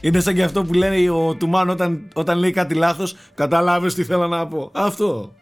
Είναι σαν και αυτό που λένε ο Τουμάν όταν, όταν λέει κάτι λάθος, κατάλαβες τι θέλω να πω. Αυτό.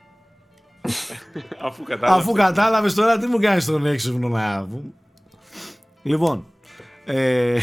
Αφού κατάλαβα. Αφού κατάλαβες τώρα τι μου κάνεις τον έξυπνο να πω. Λοιπόν, ε,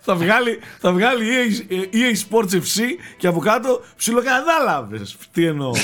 θα βγάλει, θα βγάλει EA, ε, EA Sports FC και από κάτω ψιλοκατάλαβες τι εννοώ.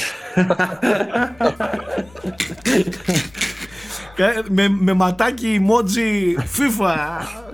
Κα- με, με ματάκι emoji FIFA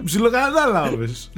ψιλοκατάλαβες.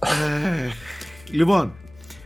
Ε, λοιπόν,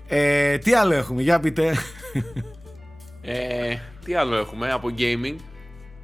ε, τι άλλο έχουμε, για πείτε. Ε, τι άλλο έχουμε από gaming;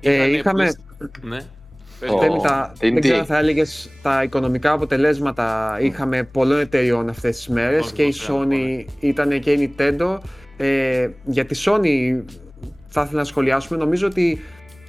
Ε, Ήτανε είχαμε- PlayStation- Ναι. Πες Ω. μου. Θέλει τα, τι- δεν τι. ξέρω αν θα έλεγες τα οικονομικά αποτελέσματα είχαμε πολλών εταιριών αυτές τις μέρες Όχι, και η όχι, όχι, Sony ήταν και η Nintendo. Ε, για τη Sony θα ήθελα να σχολιάσουμε. Νομίζω ότι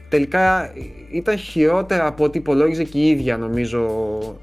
τελικά ήταν χειρότερα από ό,τι υπολόγιζε και η ίδια νομίζω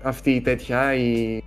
αυτή η τέτοια, η,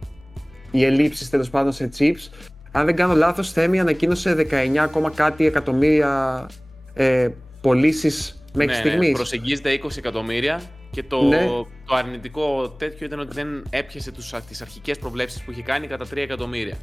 οι ελλείψεις τέλος πάντων σε chips. Αν δεν κάνω λάθος, Θέμη ανακοίνωσε 19 ακόμα κάτι εκατομμύρια ε, πωλήσεις μέχρι ναι, στιγμής. Ναι, προσεγγίζεται 20 εκατομμύρια και το, Ναι. το αρνητικό τέτοιο ήταν ότι δεν έπιασε τους, τις αρχικές προβλέψεις που είχε κάνει κατά 3 εκατομμύρια.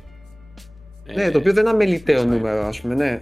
Ναι, Ε, το οποίο δεν είναι αμεληταίο ναι. νούμερο, ας πούμε, ναι.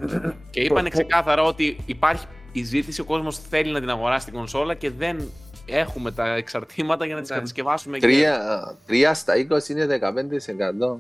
Και είπανε Πο- ξεκάθαρα ότι υπάρχει η ζήτηση, ο κόσμος θέλει να την αγοράσει την κονσόλα και δεν έχουμε τα εξαρτήματα για να τις Ναι. κατασκευάσουμε. και- Τρία, τρία στα 20 είναι 15%.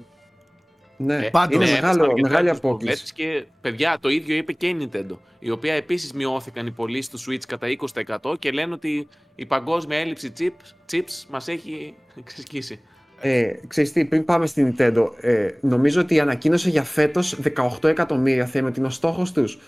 Ναι, Ε, Πάντως, είναι ναι, μεγάλο, έφτασαν μεγάλη αρκετά τους απόκληση. προβλέψεις Και παιδιά, το ίδιο είπε και η Nintendo, η οποία επίσης μειώθηκαν οι πωλήσεις του Switch κατά 20% και λένε ότι η παγκόσμια έλλειψη chips, chips μας έχει ξεσκίσει. Ε, ξέρεις τι, πριν πάμε στην Nintendo, ε, νομίζω ότι ανακοίνωσε για φέτος 18 εκατομμύρια, θέμα ότι είναι ο στόχος τους.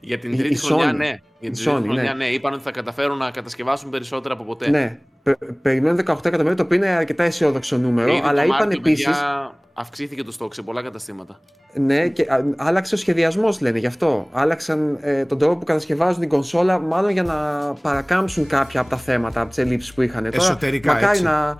Για την Η- τρίτη η χρονιά, Sony. ναι. Για Η την τρίτη Sony, χρονιά, ναι. ναι. Είπαν ότι θα καταφέρουν να κατασκευάσουν περισσότερα από ποτέ. Ναι, πε, περιμένουν 18 εκατομμύρια, το οποίο είναι αρκετά αισιόδοξο νούμερο, Ήδη το αλλά είπαν Μάρτιο, επίσης, παιδιά, αυξήθηκε το στόκ σε πολλά καταστήματα. ναι, και α, άλλαξε ο σχεδιασμός λένε γι' αυτό. Άλλαξαν ε, τον τρόπο που κατασκευάζουν την κονσόλα, μάλλον για να παρακάμψουν κάποια από τα θέματα, από τις ελλείψεις που είχαν. Τώρα, Εσωτερικά, μακάρι έτσι. να...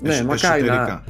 Ναι, Εσ- μακάρι να, εσωτερικά.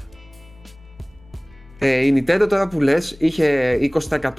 Ε, η Nintendo τώρα που λες είχε 20%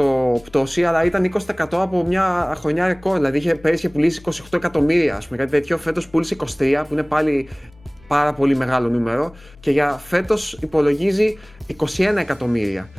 πτώση, αλλά ήταν 20% από μια χρονιά ρεκόρ. Δηλαδή είχε, πέρυσι είχε πουλήσει 28 εκατομμύρια, ας πούμε, κάτι τέτοιο. Φέτος πούλησε 23, που είναι πάλι πάρα πολύ μεγάλο νούμερο. Και για φέτος υπολογίζει 21 εκατομμύρια.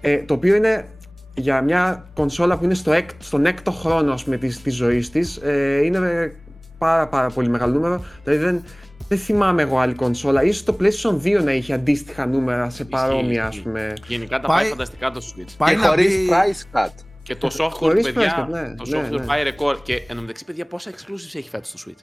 Ε, το οποίο είναι για μια κονσόλα που είναι στο έκ, στον έκτο χρόνο ας πούμε, της, της ζωής της, ε, είναι πάρα πάρα πολύ μεγάλο νούμερο. Δηλαδή δεν, δεν θυμάμαι εγώ άλλη κονσόλα. Ίσως το PlayStation 2 να είχε αντίστοιχα νούμερα σε παρόμοια, ας ισχύει. πούμε. Γενικά τα Πάει- πάει φανταστικά το Switch. Πάει και να χωρίς μπει- price cut. Και το software, Χωρίς παιδιά, price, ναι, το ναι, software ναι. πάει ρεκόρ. Και εν τω μεταξύ, παιδιά, πόσα exclusives έχει φέτος το Switch;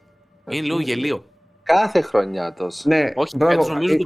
Είναι λίγο γελίο. Κάθε χρονιά τόσο. Ναι, Όχι, μπράβο. φέτος νομίζω Ε, το,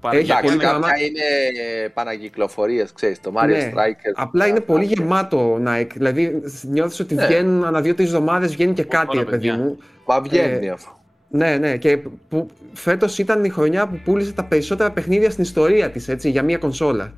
πα- το παράκαναν. Το Έχει παράκαναν. Εντάξει, πολύ κάποια γραμμά- είναι πανακυκλοφορίες, ξέρεις, το Mario ναι. Strikers. Απλά είναι πολύ γεμάτο Nike. Δηλαδή νιώθεις ότι Ναι. βγαίνουν ανά δύο-τρει εβδομάδες βγαίνει και κάτι, Όλα, ρε παιδί παιδιά. μου. Μα βγαίνει Ε, αυτό. Ναι, ναι. Και που, φέτος ήταν η χρονιά που πούλησε τα περισσότερα παιχνίδια στην ιστορία της, έτσι, για μία κονσόλα.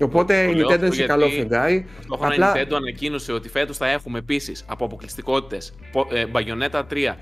Οπότε Το η λέω Nintendo αυτό είναι σε γιατί καλό φεγγάρι. Ταυτόχρονα Απλά- η Nintendo ανακοίνωσε ότι φέτος θα έχουμε επίσης από αποκλειστικότητες πο- ε, Bayonetta 3,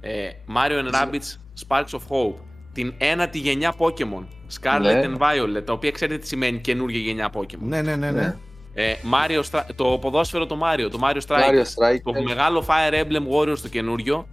ε, Mario and Rabbids Sparks of Hope, την ένατη γενιά Pokemon, Scarlet Ναι. and Violet, τα οποία ξέρετε τι σημαίνει καινούργια γενιά Pokemon. Ναι, ναι, ναι. ναι. Ναι. Ε, Mario Stra- το ποδόσφαιρο το Mario, το Mario Strikers, Mario Strikers. το μεγάλο Fire Emblem Warriors το καινούριο,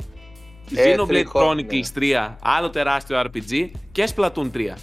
Ε, Xenoblade τριχό, Chronicles 3, άλλο τεράστιο RPG και Splatoon 3.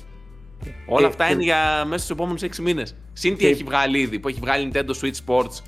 Όλα Ε, αυτά και- είναι για μέσα στους επόμενους 6 μήνες. Συν τι Και- έχει βγάλει ήδη, που έχει βγάλει Nintendo Switch Sports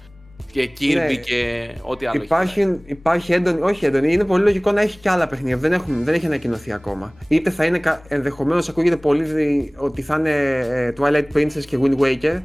και Kirby Ναι. και ό,τι άλλο έχει βγάλει. Υπάρχει, υπάρχει έντονη, όχι έντονη, είναι πολύ λογικό να έχει και άλλα παιχνίδια. Δεν, έχουν, δεν έχει ανακοινωθεί ακόμα. Είτε θα είναι, ενδεχομένως ακούγεται πολύ δι- ότι θα είναι ε, Twilight Princess και Wind Waker,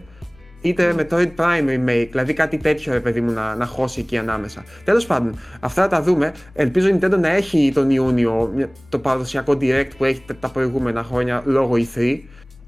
είτε Metroid Prime Remake, δηλαδή κάτι τέτοιο ρε παιδί μου να, να χώσει εκεί ανάμεσα. Τέλος πάντων, αυτά θα τα δούμε. Ελπίζω η Nintendo να έχει τον Ιούνιο μια- το παραδοσιακό Direct που έχει τα- τα προηγούμενα χρόνια λόγω E3.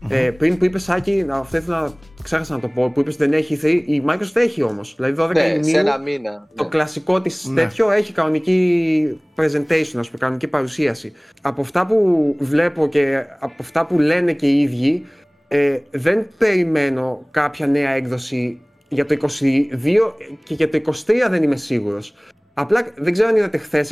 Ε, πριν που είπες Σάκη, να- αυτό ήθελα να ξέχασα να το πω, που είπες ότι δεν έχει E3, η Microsoft έχει όμως. Δηλαδή 12 Ναι, Ιουνίου σε ένα μήνα. το ναι. κλασικό της Ναι. τέτοιο έχει κανονική presentation, ας πούμε, κανονική παρουσίαση. Από αυτά που βλέπω και από αυτά που λένε και οι ίδιοι, ε, δεν περιμένω κάποια νέα έκδοση για το 22 και για το 23 δεν είμαι σίγουρος. Απλά δεν ξέρω αν είδατε χθες,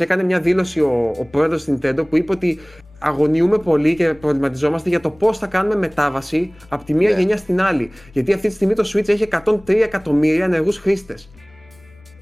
έκανε μια δήλωση ο, ο πρόεδρος της Nintendo που είπε ότι αγωνιούμε πολύ και προβληματιζόμαστε για το πώς θα κάνουμε μετάβαση από τη μία Ναι. γενιά στην άλλη. Γιατί αυτή τη στιγμή το Switch έχει 103 εκατομμύρια ενεργούς χρήστες.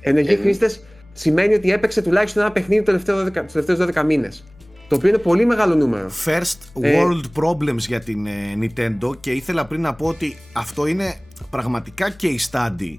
Ενεργοί Ε, χρήστες σημαίνει ότι έπαιξε τουλάχιστον ένα παιχνίδι το τελευταίο 12 τους τελευταίους 12 μήνες. Το οποίο είναι πολύ μεγάλο νούμερο. First Ε, world problems για την ε, Nintendo και ήθελα πριν να πω ότι αυτό είναι πραγματικά case study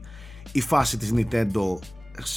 η φάση της Nintendo σ-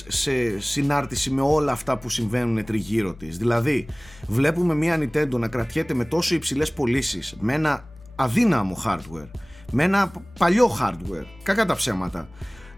σε συνάρτηση με όλα αυτά που συμβαίνουν τριγύρω της. Δηλαδή, βλέπουμε μια Nintendo να κρατιέται με τόσο υψηλές πωλήσεις, με ένα αδύναμο hardware, με ένα π- παλιό hardware, κακά τα ψέματα,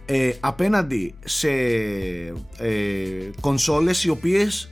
ε, απέναντι σε ε, κονσόλες οι οποίες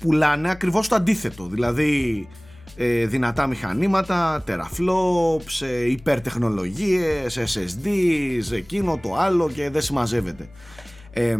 πουλάνε ακριβώς το αντίθετο. Δηλαδή ε, δυνατά μηχανήματα, teraflops, ε, υπερτεχνολογίες, SSDs, εκείνο το άλλο και δεν συμμαζεύεται. Ε,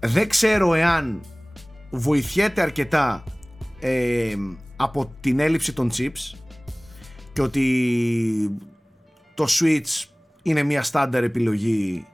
δεν ξέρω εάν βοηθιέται αρκετά ε, από την έλλειψη των chips και ότι το Switch είναι μια στάνταρ επιλογή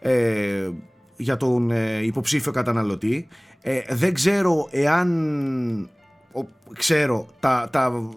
ε, για τον ε, υποψήφιο καταναλωτή. Ε, δεν ξέρω εάν ο, ξέρω τα, τα,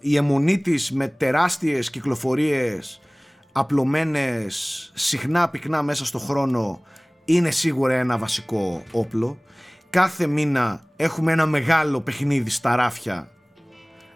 η αιμονή της με τεράστιες κυκλοφορίες απλωμένες συχνά πυκνά μέσα στο χρόνο είναι σίγουρα ένα βασικό όπλο. Κάθε μήνα έχουμε ένα μεγάλο παιχνίδι στα ράφια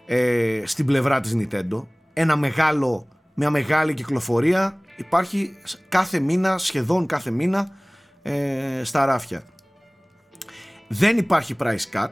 ε, στην πλευρά της Nintendo. Ένα μεγάλο, μια μεγάλη κυκλοφορία υπάρχει κάθε μήνα, σχεδόν κάθε μήνα ε, στα ράφια. Δεν υπάρχει price cut.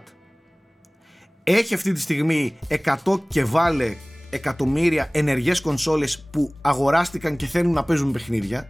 Έχει αυτή τη στιγμή 100 και βάλε εκατομμύρια ενεργές κονσόλες που αγοράστηκαν και θέλουν να παίζουν παιχνίδια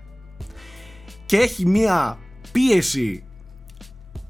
και έχει μία πίεση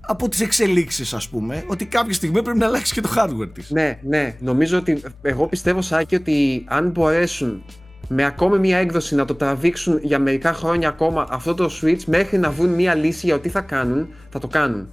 από τις εξελίξεις ας πούμε ότι κάποια στιγμή πρέπει να αλλάξει και το hardware της. Ναι, ναι. Νομίζω ότι εγώ πιστεύω Σάκη ότι αν μπορέσουν με ακόμη μία έκδοση να το τραβήξουν για μερικά χρόνια ακόμα αυτό το Switch μέχρι να βρουν μία λύση για τι θα κάνουν, θα το κάνουν.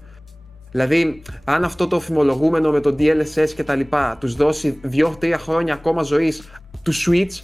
Δηλαδή, αν αυτό το φημολογούμενο με το DLSS και τα λοιπά τους δώσει 2-3 χρόνια ακόμα ζωής του Switch,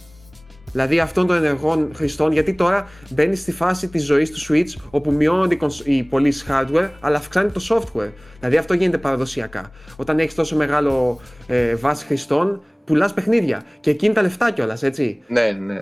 δηλαδή αυτών των ενεργών χρηστών, γιατί τώρα μπαίνει στη φάση της ζωής του Switch όπου μειώνονται οι πωλήσεις hardware, αλλά αυξάνει το software. Δηλαδή αυτό γίνεται παραδοσιακά. Όταν έχεις τόσο μεγάλο ε, βάση χρηστών, πουλάς παιχνίδια. Και εκείνη τα λεφτά κιόλας, έτσι. Ναι, ναι.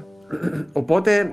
Οπότε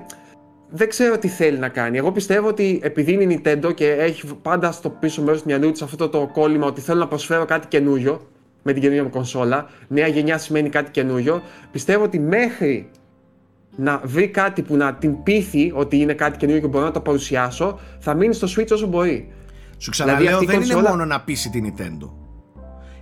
δεν ξέρω τι θέλει να κάνει. Εγώ πιστεύω ότι επειδή είναι η Nintendo και έχει πάντα στο πίσω μέρος του μυαλού της αυτό το κόλλημα ότι θέλω να προσφέρω κάτι καινούριο με την καινούργια μου κονσόλα, νέα γενιά σημαίνει κάτι καινούριο, πιστεύω ότι μέχρι να βρει κάτι που να την πείθει ότι είναι κάτι καινούριο και μπορώ να το παρουσιάσω, θα μείνει στο Switch όσο μπορεί. Σου ξαναλέω, δηλαδή, δεν είναι μόνο να πείσει την Nintendo.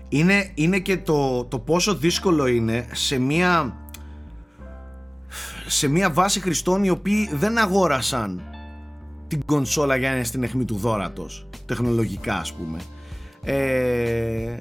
Είναι, είναι και το, το πόσο δύσκολο είναι σε μια σε μια βάση χρηστών οι οποίοι δεν αγόρασαν την κονσόλα για να είναι στην αιχμή του δόρατος τεχνολογικά ας πούμε ε,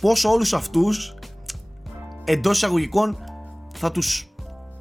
πως όλους αυτούς εντός εισαγωγικών θα τους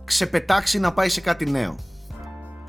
ξεπετάξει να πάει σε κάτι νέο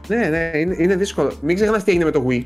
ναι, ναι, είναι, είναι δύσκολο. Μην ξεχνάς τι έγινε με το Wii.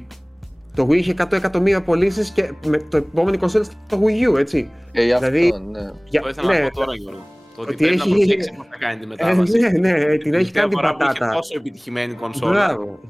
Το Wii είχε 100 εκατομμύρια πωλήσεις και με το επόμενο κονσόλα το Wii U, έτσι. Ε, γι' αυτό, δηλαδή, ναι. Για, το ήθελα ναι, να πω τώρα, Γιώργο. Το ότι, πρέπει έχει... να προσέξει πώς θα κάνει τη μετάβαση. Ε, ναι, ναι, την έχει κάνει την πατάτα. Έχει τόσο επιτυχημένη κονσόλα. Μπράβο.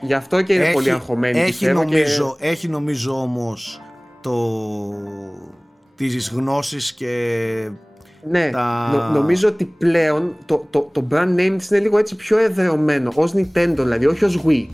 Γι' αυτό και είναι έχει, πολύ αγχωμένη. Έχει νομίζω, και... έχει νομίζω όμως το... τις γνώσεις και ναι, τα... νο, νομίζω ότι πλέον το, το, το brand name της είναι λίγο έτσι πιο εδρεωμένο, ως Nintendo δηλαδή, όχι ως Wii.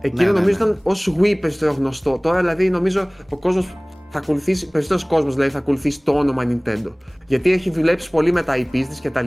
Εκείνο ναι, ναι, νομίζω ναι. ήταν ως Wii περισσότερο γνωστό. Τώρα δηλαδή νομίζω ο κόσμος θα ακολουθήσει, περισσότερος κόσμος δηλαδή θα ακολουθήσει το όνομα Nintendo. Γιατί έχει δουλέψει πολύ με τα IPs της κτλ.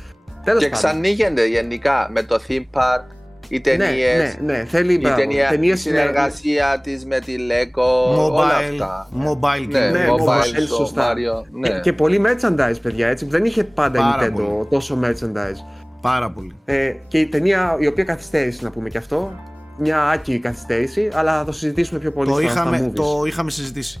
Και ξανοίγεται γενικά με το theme park, οι ταινίες. Ναι, ναι, ναι, θέλει η ταινία, η συνεργασία της με τη Lego, mobile, όλα αυτά. Mobile, ναι, ναι, mobile, mobile σωστά. Mario, ναι. Και, και πολύ merchandise, παιδιά, έτσι, δεν είχε πάντα Πάρα η Nintendo πολύ. τόσο merchandise. Πάρα πολύ. Ε, και η ταινία η οποία καθυστέρησε να πούμε και αυτό, μια άκυρη καθυστέρηση, αλλά θα το συζητήσουμε πιο πολύ το είχαμε, Το είχαμε συζητήσει.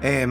Ε,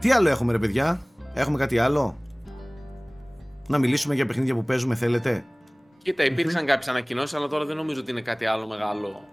τι άλλο έχουμε ρε παιδιά, έχουμε κάτι άλλο; Να μιλήσουμε για παιχνίδια που παίζουμε θέλετε; Κοίτα, υπήρξαν mm-hmm. κάποιες ανακοινώσεις, αλλά τώρα δεν νομίζω ότι είναι κάτι άλλο μεγάλο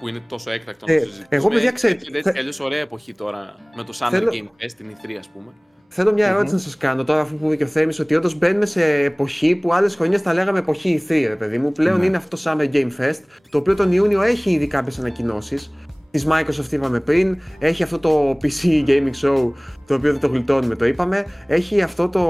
που είναι τόσο έκτακτο να ε, συζητήσουμε. Εγώ, παιδιά, ξέρετε. Έτσι, αλλιώς ωραία εποχή τώρα με το Summer Θέλω... Game Fest, την E3, ας πούμε. Θέλω μια ερώτηση mm-hmm. να σας κάνω τώρα, αφού που είπε και ο Θέμης, ότι όντως μπαίνουμε σε εποχή που άλλες χρονιές τα λέγαμε εποχή E3, ρε παιδί μου. Πλέον mm-hmm. είναι αυτό το Summer Game Fest, το οποίο τον Ιούνιο έχει ήδη κάποιες ανακοινώσεις της Microsoft είπαμε πριν, έχει αυτό το PC Gaming Show το οποίο δεν το γλιτώνουμε το είπαμε, έχει αυτό το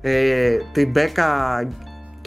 ε, Tribeca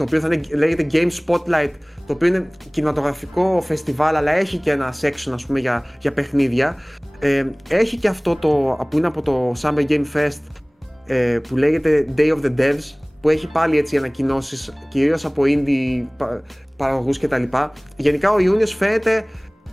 το οποίο θα είναι, λέγεται Game Spotlight το οποίο είναι κινηματογραφικό φεστιβάλ αλλά έχει και ένα section ας πούμε για, για παιχνίδια ε, έχει και αυτό το που είναι από το Summer Game Fest ε, που λέγεται Day of the Devs που έχει πάλι έτσι ανακοινώσεις κυρίως από indie παραγωγούς κτλ. Γενικά ο Ιούνιος φαίνεται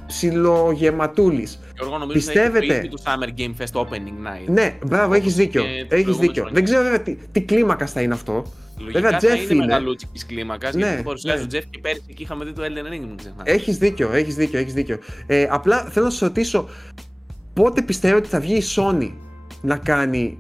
ψιλογεματούλης. Γιώργο, νομίζω Πιστεύετε... ότι το Summer Game Fest Opening Night. Ναι, μπράβο, έχεις δίκιο. Έχεις δίκιο. Δεν ξέρω βέβαια τι, τι κλίμακας θα είναι αυτό. Λογικά βέβαια, θα είναι, είναι. μεγαλούτσικη κλίμακας. Ναι, γιατί παρουσιάζει ναι. ο Τζεφ και πέρυσι εκεί είχαμε δει το Elden Ring, μην ξεχνάτε. Έχεις δίκιο, έχεις δίκιο, έχεις δίκιο. Ε, απλά θέλω να σα ρωτήσω, πότε πιστεύω ότι θα βγει η Sony να κάνει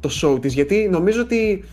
το show της, γιατί νομίζω ότι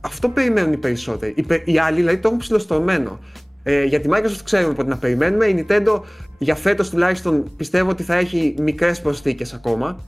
αυτό περιμένουν οι περισσότεροι. Οι, οι άλλοι δηλαδή το έχουν ψηλοστομένο. Ε, για τη Microsoft ξέρουμε πότε να περιμένουμε. Η Nintendo για φέτος τουλάχιστον πιστεύω ότι θα έχει μικρές προσθήκες ακόμα.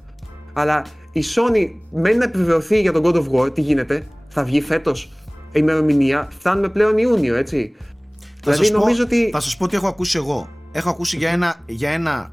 Αλλά η Sony μένει να επιβεβαιωθεί για τον God of War. Τι γίνεται, θα βγει φέτος η ημερομηνία. Φτάνουμε πλέον Ιούνιο, έτσι. Θα δηλαδή σας νομίζω πω, ότι... Θα σας πω τι έχω ακούσει εγώ. Έχω ακούσει για ένα, για ένα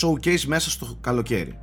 showcase μέσα στο καλοκαίρι.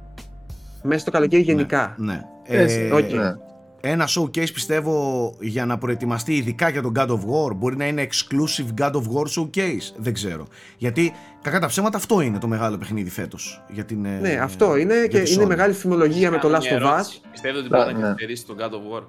Μέσα στο καλοκαίρι γενικά. Ναι. ναι. Ε, okay. ναι. ένα showcase πιστεύω για να προετοιμαστεί ειδικά για τον God of War μπορεί να είναι exclusive God of War showcase. Δεν ξέρω. Γιατί κακά τα ψέματα αυτό είναι το μεγάλο παιχνίδι φέτος. Για την, ε, Ναι, αυτό είναι για και τη είναι Sony. μεγάλη φημολογία με το Κάνω Last μια of Us. ερώτηση. Πιστεύετε ότι μπορεί Ναι, να ναι. καθυστερήσει τον God of War;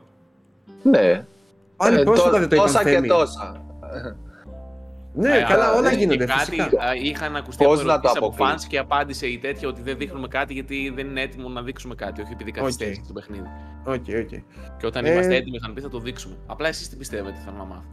Ναι. Πάλι Ε, πρόσφατα τό- δεν το είπαν τόσα και Θέμη. τόσα. Ναι, Ε, καλά, αλλά όλα δεν γίνονται είχε κάτι, φυσικά. α, Είχαν ακουστεί Πώς από να το ερωτήσεις από αποκλείει. fans και απάντησε η τέτοια ότι δεν δείχνουμε κάτι γιατί δεν είναι έτοιμο να δείξουμε κάτι. Όχι επειδή καθυστέρησε το παιχνίδι. Οκ, οκ. Και όταν Ε, είμαστε έτοιμοι θα πει θα το δείξουμε. Απλά εσείς τι πιστεύετε, θέλω να μάθω.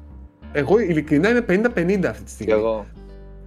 Εγώ ειλικρινά είμαι 50-50 αυτή τη Κι στιγμή. εγώ.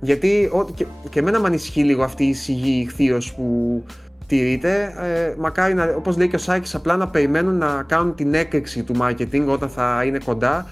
Γιατί ό, και, και εμένα με ανησυχεί λίγο αυτή η σιγή ηχθείος που τηρείται. Ε, μακάρι, να, όπως λέει και ο Σάκης, απλά να περιμένουν να κάνουν την έκρηξη του marketing όταν θα είναι κοντά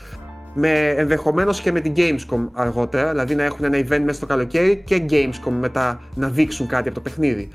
με, ενδεχομένως και με την Gamescom αργότερα, δηλαδή να έχουν ένα event μέσα στο καλοκαίρι και Gamescom μετά να δείξουν κάτι από το παιχνίδι.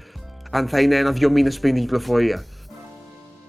Αν θα είναι ένα-δυο μήνες πριν την κυκλοφορία.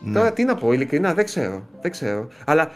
Ναι. Τώρα τι να πω, ειλικρινά δεν ξέρω. Δεν ξέρω. Αλλά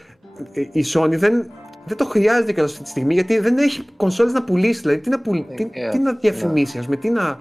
ε, η Sony δεν, δεν το χρειάζεται κιόλας αυτή τη στιγμή γιατί δεν έχει κονσόλες να πουλήσει. Δηλαδή τι να, πουλ... τι, Ε, τι να ναι. διαφημίσει, ας πούμε, τι να.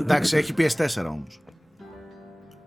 Εντάξει, έχει PS4 όμως.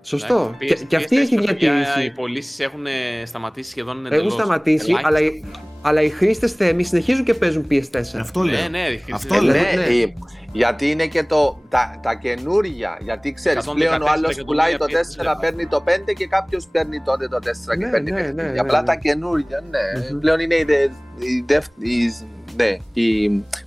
Σωστό. Εντάξει, Και, PS- και αυτή PS4 έχει παιδιά, Οι διατήρηση. πωλήσεις έχουν ε, σταματήσει σχεδόν Έχουν εντελώς. σταματήσει, Ελάχιστα. αλλά, οι- αλλά οι χρήστες θέμη συνεχίζουν και παίζουν PS4. Αυτό Ναι, λέω. ναι, ρε, Αυτό ε, λέω. ναι. Ναι, ε, γιατί είναι και το, τα, τα καινούρια. Γιατί ξέρεις, 114 πλέον ο άλλος πουλάει το εκατομμύρια 4, παίρνει το 5 και κάποιος παίρνει τότε το 4 και Ναι, παίρνει ναι, παιχνίδια. ναι, ναι, Απλά ναι. τα καινούρια, ναι. Μμμ. Πλέον είναι οι, δε, οι, δευ- οι- ναι, οι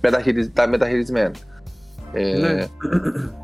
μεταχειρισ- τα μεταχειρισμένα. Ε, Ναι.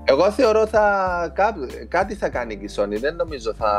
Εγώ θεωρώ θα, κά- κάτι θα κάνει και η Sony. Δεν νομίζω θα,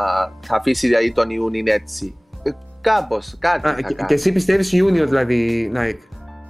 θα αφήσει δηλαδή τον Ιούνιν έτσι. Ε, Κάπως, κάτι Α, θα και, κάνει. και εσύ πιστεύεις Ιούνιο δηλαδή, Nike;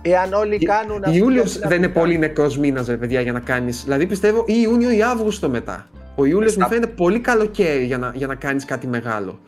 Εάν όλοι κάνουν αυτό Ιούλιο που δεν είναι θα πολύ νεκρός μήνας, ρε παιδιά, για να κάνεις. Δηλαδή πιστεύω ή Ιούνιο ή Αύγουστο μετά. Ο Ιούλιος Στα- μου φαίνεται πολύ καλοκαίρι για να, για να κάνεις κάτι μεγάλο.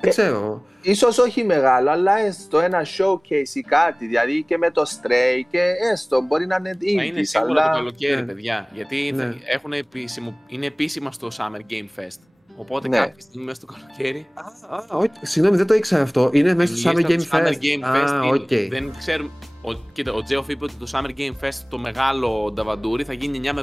Δεν Ε, ξέρω. Ίσως όχι μεγάλο, αλλά έστω ένα showcase ή κάτι, δηλαδή και με το Stray και έστω μπορεί να είναι Θα είναι indies, σίγουρα αλλά... το καλοκαίρι, Ναι. παιδιά. Γιατί Ναι. θα- έχουν επίσημο, είναι επίσημα στο Summer Game Fest. Οπότε Ναι. κάποια στιγμή μέσα στο καλοκαίρι. Α, α, όχι, συγγνώμη, δεν το ήξερα αυτό. Είναι μέσα στο η Summer λίστα Game του Summer Fest. Game Fest Α, είναι- οκ. Δεν ξέρουμε. Ο, κοίτα, ο Τζέοφ είπε ότι το Summer Game Fest, το μεγάλο νταβαντούρι, θα γίνει 9 με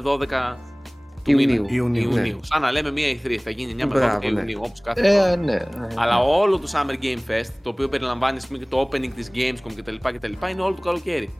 12 του Ιουνίου. μήνα. Ιουνίου, Ιουνίου. Σαν να λέμε μία E3, θα γίνει 9 με 12 Μπράβο, ναι. Ιουνίου, όπως κάθε χρόνο. Ε, ναι. Αλλά όλο το Summer Game Fest, το οποίο περιλαμβάνει ας πούμε, και το opening της Gamescom κτλ, κτλ, είναι όλο το καλοκαίρι.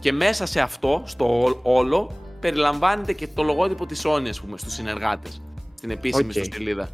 Και μέσα σε αυτό, στο ό- όλο, περιλαμβάνεται και το λογότυπο της Sony, ας πούμε, στους συνεργάτες. Στην επίσημη OK. Okay.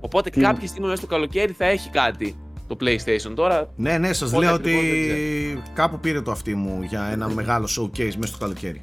Οπότε Τι- κάποια στιγμή μέσα στο καλοκαίρι θα έχει κάτι το PlayStation. Τώρα Ναι, ναι, σας Πότε λέω ακριβώς ότι δεν κάπου πήρε το αυτί μου για ένα μεγάλο showcase μέσα στο καλοκαίρι.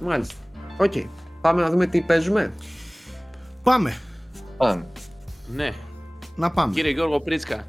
Μάλιστα. Οκ. Πάμε να δούμε τι παίζουμε. Πάμε, Πάμε. Ναι. να πάμε. Κύριε Γιώργο Πρίτσκα.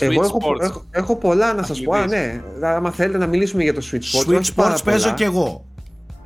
Εγώ Switch έχω, Sports. έχω, έχω πολλά να σας πω. Α, Αθλητής. ναι. Άμα θέλετε να μιλήσουμε για το Switch Sports. Switch όχι πάρα Sports παίζω πολλά. κι εγώ.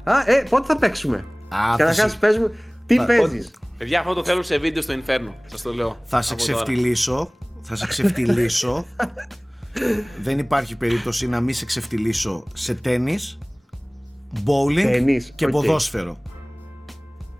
Α, ε, πότε θα παίξουμε; Α, θα, Καταρχάς σε, παίζουμε. Τι Θα- παίζεις; Παιδιά, αυτό το θέλω σε βίντεο στο Inferno. Σας το λέω. θα σε από τώρα. ξεφτυλίσω. Θα σε ξεφτυλίσω. Δεν υπάρχει περίπτωση να μην σε ξεφτυλίσω σε τένις, bowling Τένις, και οκ. ποδόσφαιρο.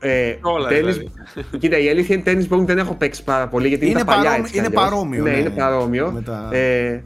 Ε, Όλα, τένις- δηλαδή. Κοίτα, η αλήθεια είναι tennis bowling δεν έχω παίξει πάρα πολύ γιατί είναι, Είναι τα παλιά παρόμοιο- έτσι κι είναι αλλιώς. παρόμοιο, Ναι, ναι. είναι παρόμοιο. Με τα- Ε,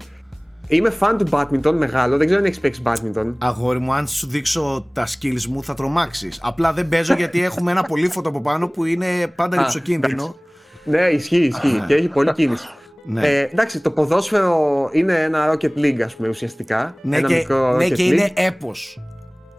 είμαι fan του badminton μεγάλο, δεν ξέρω αν έχεις παίξει badminton. Αγόρι μου, αν σου δείξω τα skills μου θα τρομάξεις. Απλά δεν παίζω γιατί έχουμε ένα πολύφωτο από πάνω που είναι πάντα Α, ρηψοκίνδυνο. Ναι, ισχύει, ισχύει Α. και έχει πολλή κίνηση. Ναι. Ε, εντάξει, το ποδόσφαιρο είναι ένα Rocket League, ας πούμε, ουσιαστικά. Ναι, ένα και, μικρό ναι Rocket και League. είναι έπος.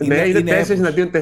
Ναι, είναι, είναι 4 έπος. εναντίον 4.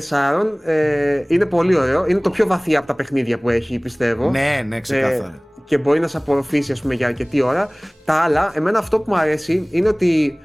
Ε, είναι πολύ ωραίο. Είναι το πιο βαθύ από τα παιχνίδια που έχει, πιστεύω. Ναι, ναι, ξεκάθαρα. Ε, και μπορεί να σε απορροφήσει, ας πούμε, για αρκετή ώρα. Τα άλλα, εμένα αυτό που μου αρέσει είναι ότι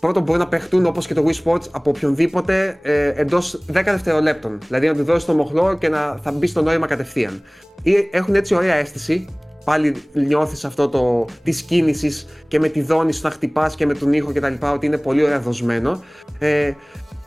πρώτον μπορεί να παιχτούν όπως και το Wii Sports από οποιονδήποτε ε, εντός 10 δευτερολέπτων. Δηλαδή να του δώσεις το μοχλό και να θα μπει στο νόημα κατευθείαν. Ή έχουν έτσι ωραία αίσθηση. Πάλι νιώθεις αυτό το, της κίνησης και με τη δόνη σου να χτυπάς και με τον ήχο κτλ. ότι είναι πολύ ωραία δοσμένο. Ε,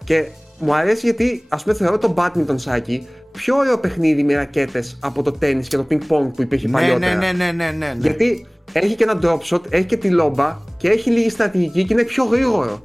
και μου αρέσει γιατί ας πούμε θεωρώ το badminton σάκι πιο ωραίο παιχνίδι με ρακέτες από το τέννις και το ping pong που υπήρχε Ναι, παλιότερα. ναι, ναι, ναι, ναι, ναι, ναι. Γιατί έχει και ένα drop shot, έχει και τη λόμπα και έχει λίγη στρατηγική και είναι πιο γρήγορο.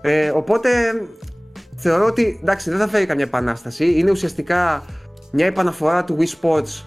Ε, οπότε θεωρώ ότι εντάξει δεν θα φέρει καμιά επανάσταση. Είναι ουσιαστικά μια επαναφορά του Wii Sports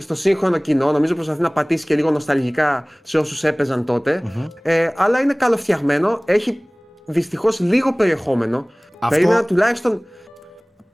στο σύγχρονο κοινό. Νομίζω προσπαθεί να πατήσει και λίγο νοσταλγικά σε όσους έπαιζαν τότε. Ε, αλλά είναι καλοφτιαγμένο. Έχει δυστυχώς λίγο περιεχόμενο. Αυτό- Περίμενα τουλάχιστον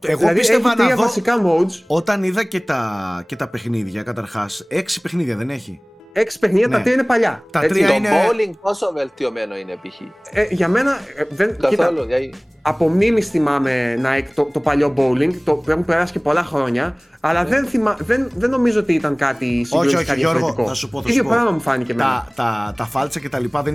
Εγώ δηλαδή, πίστευα έχει τρία να δω βασικά modes, όταν είδα και τα, και τα παιχνίδια καταρχάς έξι παιχνίδια δεν έχει έξι παιχνίδια, Ναι. τα τρία είναι παλιά. τα Έτσι, τρία το είναι bowling πόσο βελτιωμένο είναι π.χ. Ε, για μένα, ε, δεν, κοίτα, Καθόλου. δηλαδή, από μνήμη θυμάμαι Nike, το, το παλιό bowling, το που έχουν περάσει και πολλά χρόνια, αλλά δεν, θυμα, δεν, δεν νομίζω ότι ήταν κάτι όχι συγκλονιστικά όχι Γιώργο διαφορετικό. θα σου πω, θα ίδιο σου πω. πράγμα μου φάνηκε εμένα. τα, τα, τα φάλτσα και τα λοιπά δεν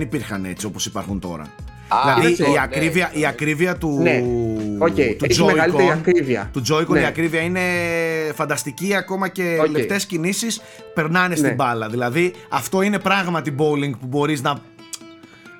υπήρχαν έτσι όπως υπάρχουν τώρα Α, δηλαδή κοίταξε, η ναι. ακρίβεια, η ακρίβεια του, Ναι. Οκ, του έχει μεγαλύτερη Joy-Con ακρίβεια. του Joy-Con Ναι. η ακρίβεια είναι φανταστική ακόμα και Οκ. λεπτές κινήσεις περνάνε στην Ναι. μπάλα δηλαδή αυτό είναι πράγματι bowling που μπορείς να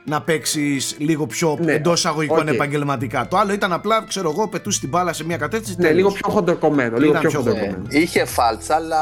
να παίξεις λίγο πιο Ναι, εντός εισαγωγικών οκ. επαγγελματικά. Το άλλο ήταν απλά, ξέρω εγώ, πετούσε την μπάλα σε μια κατεύθυνση. Ναι, τέλος. λίγο πιο χοντροκομμένο. Λίγο Ήταν πιο πιο χοντροκομμένο. ναι. Είχε φάλτσα, αλλά.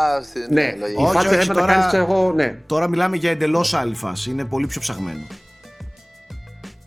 Ναι, λογικά. η Όχι, φάλτσα όχι, έπρεπε να τώρα- κάνεις, ξέρω εγώ, ναι. Τώρα μιλάμε για εντελώς άλλη φάση. Είναι πολύ πιο ψαγμένο.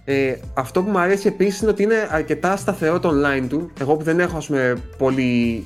Ε, αυτό που μου αρέσει επίσης είναι ότι είναι αρκετά σταθερό το online του. Εγώ που δεν έχω ας πούμε, πολύ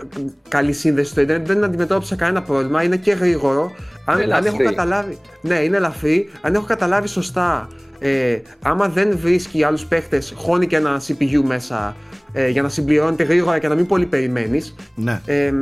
ε, καλή σύνδεση στο Ιντερνετ, δεν αντιμετώπισα κανένα πρόβλημα. Είναι και γρήγορο. Αν, Είναι αν έχω ελαφρύ. καταλάβει. Ναι, είναι ελαφρύ. Αν έχω καταλάβει σωστά, ε, άμα δεν βρίσκει άλλους παίχτε, χώνει και ένα CPU μέσα ε, για να συμπληρώνεται γρήγορα και να μην πολύ περιμένεις. Ναι. Ε,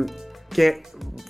και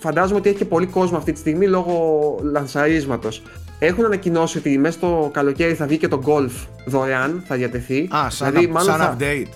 φαντάζομαι ότι έχει και πολύ κόσμο αυτή τη στιγμή λόγω λανσαρίσματος. Έχουν ανακοινώσει ότι μέσα στο καλοκαίρι θα βγει και το golf δωρεάν, θα διατεθεί. Α, σαν, Δηλαδή, up- μάλλον σαν θα- update.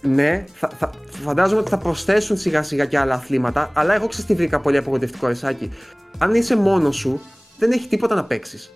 Ναι, θα, θα, φαντάζομαι ότι θα προσθέσουν σιγά σιγά και άλλα αθλήματα, αλλά εγώ ξέρω τι βρήκα πολύ απογοητευτικό ρεσάκι. Αν είσαι μόνος σου, δεν έχει τίποτα να παίξεις.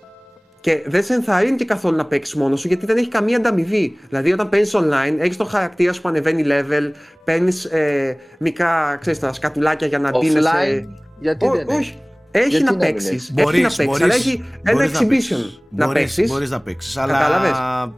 Και δεν σε ενθαρρύνει και καθόλου να παίξεις μόνος σου γιατί δεν έχει καμία ανταμοιβή. Δηλαδή, όταν παίζει online, έχεις τον χαρακτήρα σου που ανεβαίνει level, παίρνεις ε, μικρά ξέρεις, τα σκατουλάκια για να ντύνεσαι. Offline, γιατί Ω- δεν είναι. όχι. Έχει Γιατί να να μην παίξεις. είναι. Έχει Μπορείς, να παίξεις, μπορείς, αλλά έχει ένα μπορείς να exhibition παίξεις. να Μπορείς- παίξεις. Μπορείς να παίξεις, αλλά... Κατάλαβες;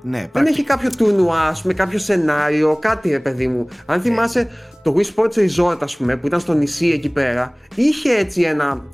Ναι, Δεν πρακτι- έχει κάποιο τουρνουά, ας πούμε, κάποιο σενάριο, κάτι ρε παιδί μου. Αν θυμάσαι το Wii Sports Resort, ας πούμε, που ήταν στο νησί εκεί πέρα, είχε έτσι ένα.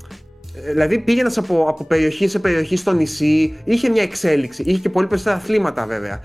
ε, Δηλαδή πήγαινε από, από περιοχή σε περιοχή στο νησί, είχε μια εξέλιξη. Είχε και πολύ περισσότερα αθλήματα βέβαια.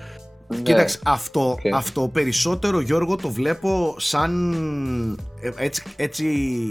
Ναι. Κοίταξε, αυτό, Οκ. αυτό περισσότερο Γιώργο το βλέπω σαν ε, έτσι, έτσι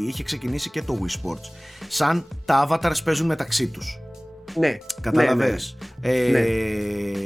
είχε ξεκινήσει και το Wii Sports σαν τα avatars παίζουν μεταξύ τους Ναι. Καταλαβες; Ε, Ναι.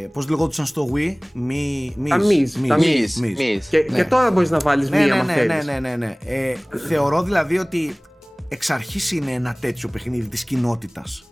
Πώς λεγόντουσαν στο Wii; Μη, μης, Τα μης, τα Μυς, μης. μυς. Και, Ναι. και τώρα μπορείς να βάλεις Ναι, μία, ναι, άμα ναι, θέλεις. ναι, ναι, ναι, ναι. Ε, θεωρώ δηλαδή ότι εξ αρχής είναι ένα τέτοιο παιχνίδι της κοινότητας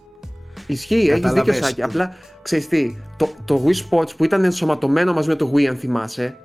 Ισχύει, έχεις Καταλαβες. δίκιο Σάκη. Απλά ξέρεις τι, το, το Wii Sports που ήταν ενσωματωμένο μαζί με το Wii, αν θυμάσαι,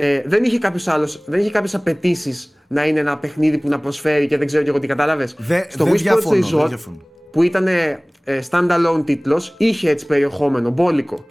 ε, δεν είχε κάποιος άλλος, δεν είχε κάποιες απαιτήσεις να είναι ένα παιχνίδι που να προσφέρει και δεν ξέρω και εγώ τι κατάλαβες; Δε, Στο δεν Wii Sports διαφωνώ, δεν Resort, διαφωνώ. που ήταν ε, standalone τίτλος, είχε έτσι περιεχόμενο, μπόλικο.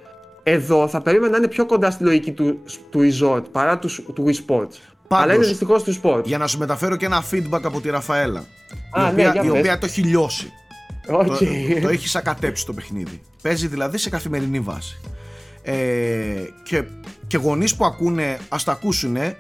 Εδώ θα περίμενα να είναι πιο κοντά στη λογική του, του Resort παρά τους, του Wii Sports. Πάντως, Αλλά είναι δυστυχώς του Sports. Για να σου μεταφέρω και ένα feedback από τη Ραφαέλα Α, η, ναι, οποία, για η πες. οποία το έχει λιώσει Οκ. το, το έχει σακατέψει το παιχνίδι. Παίζει δηλαδή σε καθημερινή βάση. Ε, και, και γονείς που ακούνε, ας το ακούσουνε,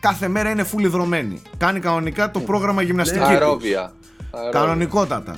κάθε μέρα είναι φουλ ιδρωμένοι. Κάνει κανονικά το πρόγραμμα γυμναστική. τους. Αερόβια. Αερόβια. Κανονικότατα.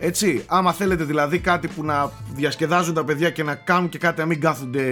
Έτσι, άμα θέλετε δηλαδή κάτι που να διασκεδάζουν τα παιδιά και να κάνουν και κάτι να μην κάθονται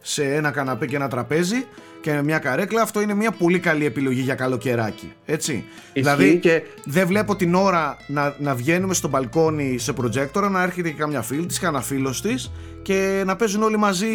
σε ένα καναπέ και ένα τραπέζι και με μια καρέκλα, αυτό είναι μια πολύ καλή επιλογή για καλοκαιράκι. Έτσι. δηλαδή, και- δεν βλέπω την ώρα να, να βγαίνουμε στο μπαλκόνι σε προτζέκτορα, να έρχεται και καμιά φίλη της, κανένα φίλος της και να παίζουν όλοι μαζί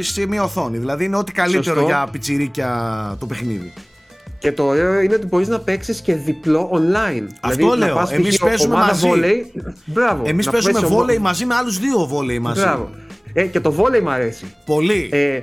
σε μια οθόνη. Δηλαδή είναι ό,τι καλύτερο Σωστό. για πιτσιρίκια το παιχνίδι. Και το ωραίο είναι ότι μπορείς να παίξεις και διπλό online. Αυτό δηλαδή, λέω. Να πας Εμείς π.χ. παίζουμε ομάδα μαζί. Βόλεϊ, μπράβο. Εμείς να παίζουμε παίζεις βόλεϊ ομό- μαζί με άλλους δύο βόλεϊ μαζί. Μπράβο. Ε, και το βόλεϊ μου αρέσει. Πολύ. Ε,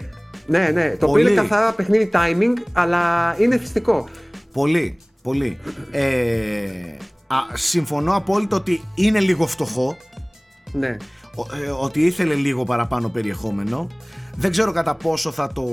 ναι, ναι. Το Πολύ. οποίο είναι καθαρά παιχνίδι timing, αλλά είναι θυστικό. Πολύ, πολύ. Ε, α, συμφωνώ απόλυτα ότι είναι λίγο φτωχό, Ναι. ο- ε, ότι ήθελε λίγο παραπάνω περιεχόμενο. Δεν ξέρω κατά πόσο θα το,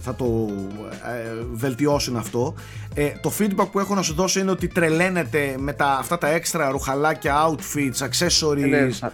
θα το ε, βελτιώσουν αυτό. Ε, το feedback που έχω να σου δώσω είναι ότι τρελαίνεται με τα, αυτά τα έξτρα ρουχαλάκια, outfits, accessories. Ε, ναι, φα-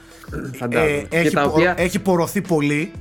φαντάζομαι. Ε, έχει, και τα πο- οποία, έχει πορωθεί πολύ.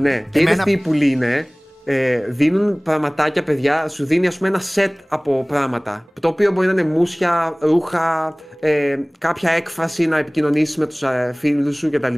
Ναι, και Εμένα- είδες τι οι πουλοί είναι; Ε, δίνουν πραγματάκια, παιδιά. Σου δίνει ας πούμε ένα set από πράγματα. Το οποίο μπορεί να είναι μουσια, ρούχα, ε, κάποια έκφραση να επικοινωνήσεις με τους ε, φίλους σου κτλ.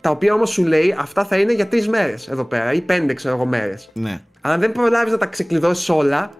Τα οποία όμως σου λέει αυτά θα είναι για τρεις μέρες εδώ πέρα ή πέντε ξέρω εγώ μέρες. Ναι. Αν δεν προλάβεις να τα ξεκλειδώσεις όλα,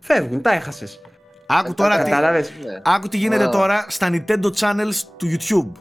φεύγουν, τα έχασες. Άκου τώρα τι, Κατάλαβες; Ναι. άκου τι γίνεται Α. τώρα στα Nintendo channels του YouTube.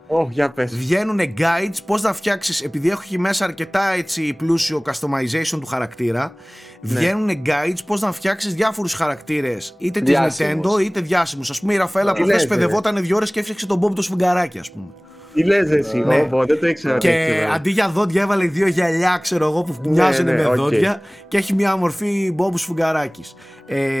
Ω, για πες. Βγαίνουν guides πώς να φτιάξεις επειδή έχω εκεί μέσα αρκετά έτσι πλούσιο customization του χαρακτήρα Ναι. βγαίνουν guides πώς να φτιάξεις διάφορους χαρακτήρες είτε της Διάσημους. Nintendo είτε διάσημους ας πούμε η Ραφαέλα Τι προχθές λες, ρε. παιδευόταν δύο ώρες και έφτιαξε τον Bob το σφουγγαράκι ας πούμε Τι λες εσύ, Ναι. Ω, πω, δεν το ήξερα και τέτοιο, αντί για δόντια έβαλε δύο γυαλιά ξέρω εγώ που μοιάζουν ναι, με οκ. δόντια και έχει μια μορφή Μπομπ Σφουγγαράκης ε,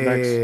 Εντάξει.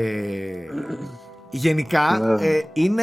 Γενικά Ναι. ε, είναι,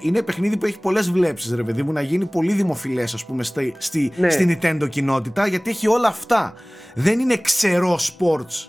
είναι παιχνίδι που έχει πολλές βλέψεις ρε παιδί μου να γίνει πολύ δημοφιλές ας πούμε στη, στη, Ναι. στη Nintendo κοινότητα γιατί έχει όλα αυτά δεν είναι ξερό sports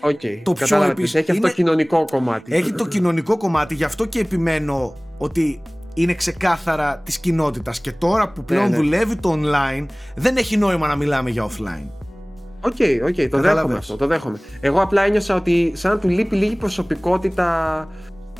OK, το πιο κατάλαβα τι επίσης Έχει αυτό είναι- το κοινωνικό κομμάτι. έχει το κοινωνικό κομμάτι γι' αυτό και επιμένω ότι είναι ξεκάθαρα της κοινότητας και τώρα που πλέον ναι. δουλεύει το online δεν έχει νόημα να μιλάμε για offline OK, OK, το Κατάλαβες. δέχομαι αυτό, το δέχομαι. Εγώ απλά ένιωσα ότι σαν να του λείπει λίγη προσωπικότητα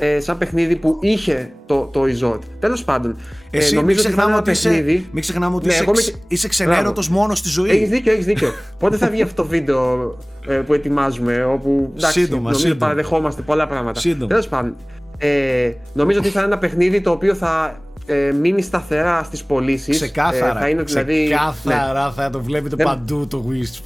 ε, σαν παιχνίδι που είχε το, το Resort. Τέλος πάντων, Εσύ ε, μην νομίζω ότι θα είναι ξεχνάμε ένα ότι είσαι, παιχνίδι... μην ξεχνάμε ότι Ναι, είσαι, εγώ ξ- με- είσαι ξενέρωτος μόνος στη ζωή. Έχεις δίκιο, έχεις δίκιο. Πότε θα βγει αυτό το βίντεο ε, που ετοιμάζουμε, όπου εντάξει, Σύντομα, νομίζω σύντομα. παραδεχόμαστε πολλά πράγματα. Σύντομα. Τέλος πάντων, ε, νομίζω ότι θα είναι ένα παιχνίδι το οποίο θα ε, μείνει σταθερά στις πωλήσεις. Ξεκάθαρα, θα είναι δηλαδή, ξεκάθαρα θα το βλέπετε Δεν- παντού το Wii,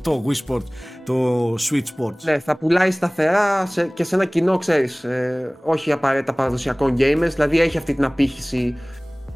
το Wii Sport, το Switch Sports. Ναι, θα πουλάει σταθερά σε, και σε ένα κοινό, ξέρεις, ε, όχι απαραίτητα παραδοσιακών gamers, δηλαδή έχει αυτή την απήχηση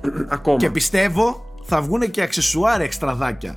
ακόμα. Και πιστεύω θα βγουν και αξεσουάρ εξτραδάκια.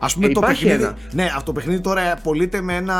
Α πούμε Ε, το υπάρχει παιχνίδι. ένα. Ναι, αυτό το παιχνίδι τώρα πωλείται με ένα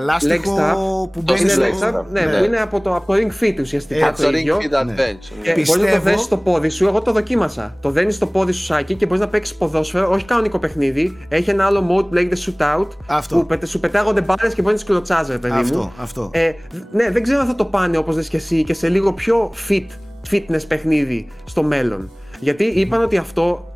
λάστιχο Leg strap. που Το μπαίνει είναι, στο- στο. Lexa, Lexa, ναι, ναι. που είναι από το, από το Ring Fit ουσιαστικά Ε, το Το Ring ίδιο. Fit ναι. Adventure. Και ναι. Πιστεύω- μπορείς να το δέσεις στο πόδι σου. Εγώ το δοκίμασα. Το δένεις στο πόδι σου σάκι και μπορείς να παίξεις ποδόσφαιρο, όχι κανονικό παιχνίδι. Έχει ένα άλλο mode που λέγεται shootout. Αυτό. Που πετε- σου πετάγονται μπάλες και μπορείς να τις κλωτσάζεις, ρε παιδί Αυτό, μου. αυτό. Ε, ναι, δεν ξέρω αν θα το πάνε όπως λες και εσύ και σε λίγο πιο fit, fitness παιχνίδι στο μέλλον. Γιατί είπαν ότι αυτό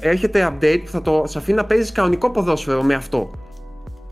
έρχεται update που θα το σε αφήνει να παίζεις κανονικό ποδόσφαιρο με αυτό.